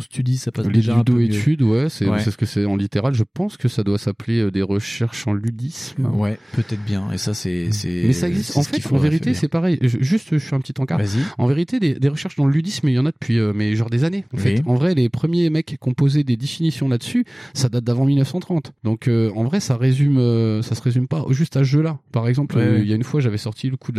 studies, ça passe Les déjà un peu mieux. ouais, c'est ce que c'est en littéral. Je pense que ça doit s'appeler des recherches en ludisme. Ouais, peut-être bien. Et ça, c'est. Mais ça existe. En fait, en vérité, c'est pareil. Je- juste, je suis un petit encart. Vas-y. En vérité, des, des recherches dans le ludisme, il y en a depuis, euh, mais genre des années. En Oui. fait, en vrai, les premiers mecs qui posé des définitions là-dessus, ça date d'avant 1930. Donc, euh, en vrai, ça résume euh, ça se résume pas juste à ce jeu-là. Par exemple, Ouais, euh, il y a une fois, j'avais sorti le coup de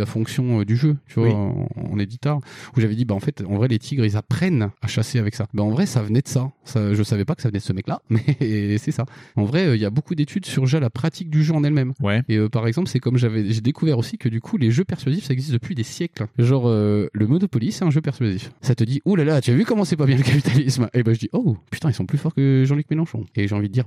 la fonction du jeu, tu vois, Oui. en, en éditeur, où j'avais dit, bah en fait, en vrai, les tigres, ils apprennent à chasser avec ça. Bah en vrai, ça venait de ça. ça je savais pas que ça venait de ce mec-là, mais c'est ça. En vrai, il y a beaucoup d'études sur déjà la pratique du jeu en elle-même. Ouais. Et euh, par exemple, c'est comme j'avais, j'ai découvert aussi que du coup, les jeux persuasifs, ça existe depuis des siècles. Genre, euh, le Monopoly, c'est un jeu persuasif. Ça te dit, ouh là là, tu as vu comment c'est pas bien le capitalisme? Et ben je dis, oh putain, ils sont plus forts que Jean-Luc Mélenchon. Et j'ai envie de dire,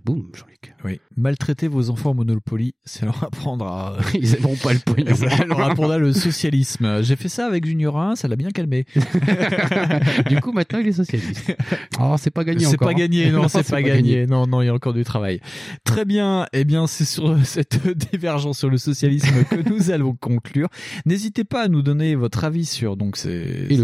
boum, Jean-Luc. Oui. Maltraiter vos enfants au Monopoly, c'est leur apprendre à. Ils aimeront pas le pognon. Ça leur apprendre le socialisme. J'ai fait ça avec Junior 1, ça l'a bien calmé. du coup, maintenant, il est socialiste. Oh, c'est pas gagné C'est encore. pas hein. gagné, non, c'est pas, gagné. Non, non, il y a encore du travail. Très bien. Eh bien, c'est sur cette divergence sur le socialisme que nous allons conclure. N'hésitez pas à nous donner votre avis sur donc c'est Et le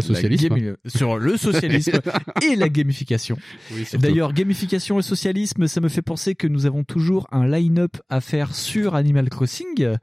socialisme. game- sur le socialisme et la gamification. Oui. D'ailleurs, gamification et socialisme, ça me fait penser que nous avons toujours un line-up à faire sur Animal Crossing.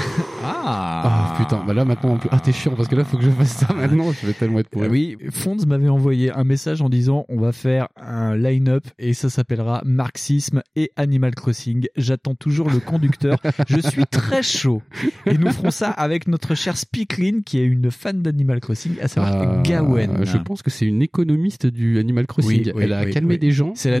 ah. Ah putain, bah là maintenant, en plus- ah t'es chiant parce que là, faut que je fasse ça maintenant. Je vais tellement être pour oui, Fonds m'avait envoyé un message en disant on va faire un line-up et ça s'appellera Marxisme et Animal Crossing. J'attends toujours le conducteur. Je suis très chaud. Et nous ferons ça avec notre chère Speakerine qui est une fan d'Animal Crossing, à savoir Euh, Gawen. Je pense que c'est une économiste du Animal Crossing. Oui, oui, elle a oui, calmé des gens. C'est la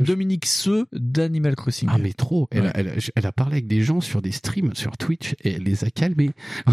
Dominique Seux d'Animal Crossing. Ah mais trop. Elle, Ouais. a, elle, a, elle a parlé avec des gens sur des streams sur Twitch et elle les a calmés.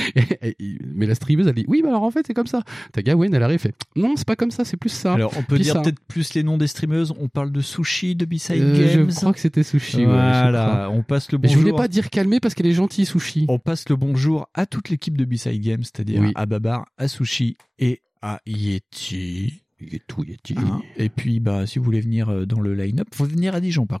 Mais la streameuse elle dit oui, bah alors en fait c'est comme ça. Ta Gawen elle arrive et fait non c'est pas comme ça, c'est plus ça. Alors on peut Puis dire ça. peut-être plus les noms des streameuses. On parle de Sushi, de B-Side Euh, Games. je crois que c'était Sushi. Voilà, on passe le Mais bonjour. je voulais pas dire calmer parce qu'elle est gentille Sushi. On passe le bonjour à toute l'équipe de B-Side Games, c'est-à-dire Oui. à Babar, à Sushi et à Yeti. Yeti, Yeti. Hein et puis, bah, si vous voulez venir euh, dans le line-up, faut venir à Dijon par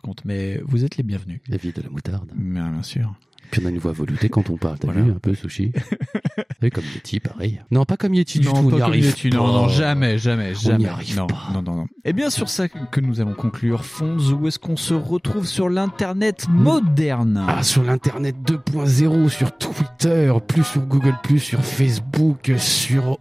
contre, mais vous êtes les bienvenus. La vie de la moutarde. Bien, bien sûr. Puis on a une voix veloutée quand on parle, t'as Voilà. vu un peu Sushi Et comme Yeti pareil. Non pas comme Yeti du non, tout, on n'y arrive Yeti, pas. non, non, jamais, jamais, On jamais. n'y arrive non, pas. non, non, non. Et bien sur ça que nous allons conclure, Fonds, où est-ce qu'on se retrouve sur l'internet moderne? Ah, sur l'internet 2.0, sur Twitter, plus sur Google, plus sur Facebook, sur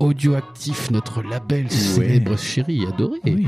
Audioactif, notre label célèbre chéri, adoré. Oui.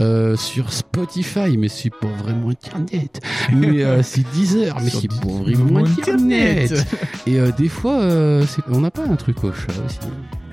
Euh, sur Spotify, mais c'est pas vraiment internet. Mais euh, c'est Deezer, mais c'est pas vraiment internet. Internet. Et euh, des fois, euh, c'est- on n'a pas un truc au chat aussi.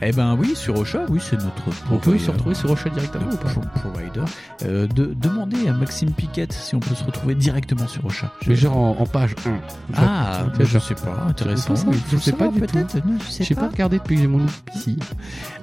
Eh ben oui, sur Ocha, oui, c'est notre. On peut se retrouver sur Ocha directement ou pas? Pro- provider. Euh, de, demandez à Maxime Piquette si on peut se retrouver directement sur Ocha. Je- Mais genre en, en page 1. Ah, je genre- sais pas, Je intéressant. sais pas, Il je sais pas du tout. peut-être, non, je sais J'ai pas regardé depuis que j'ai mon ici.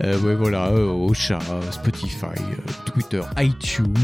Euh, ouais, voilà, euh, Ocha, euh, Spotify, euh, Twitter, iTunes.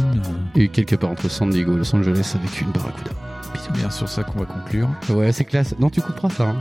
Et quelque part entre San Diego et Los Angeles avec une barracuda. C'est bien sur ça qu'on va conclure. Ouais, c'est classe. Non, tu couperas ça. hein.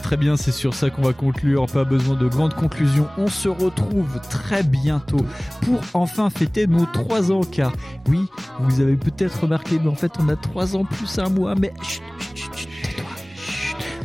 Très bien, c'est sur ça qu'on va conclure. Pas besoin de grandes conclusions. On se retrouve très bientôt pour enfin fêter nos 3 ans. Car oui, vous avez peut-être remarqué, mais en fait, on a 3 ans plus un mois. Mais chut, chut, chut, chut, tais-toi. Chut.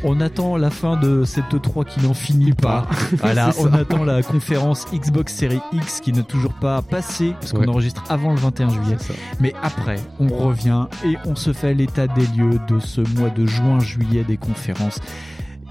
On attend la fin de cette 3 qui n'en finit pas. Voilà, on attend la conférence Xbox Series X qui n'a toujours pas passé parce qu'on Ouais. enregistre avant le 21 juillet. Mais après, on revient et on se fait l'état des lieux de ce mois de juin-juillet des conférences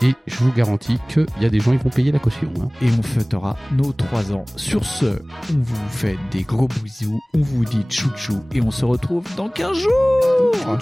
Et je vous garantis qu'il y a des gens qui vont payer la caution. hein. et on fêtera nos 3 ans. Sur ce, on vous fait des gros bisous, on vous dit chouchou et on se retrouve dans 15 jours.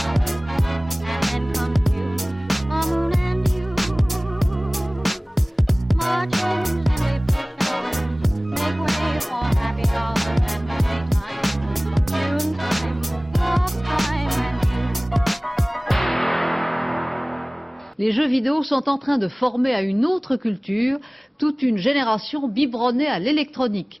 Les jeux vidéo sont en train de former à une autre culture toute une génération biberonnée à l'électronique.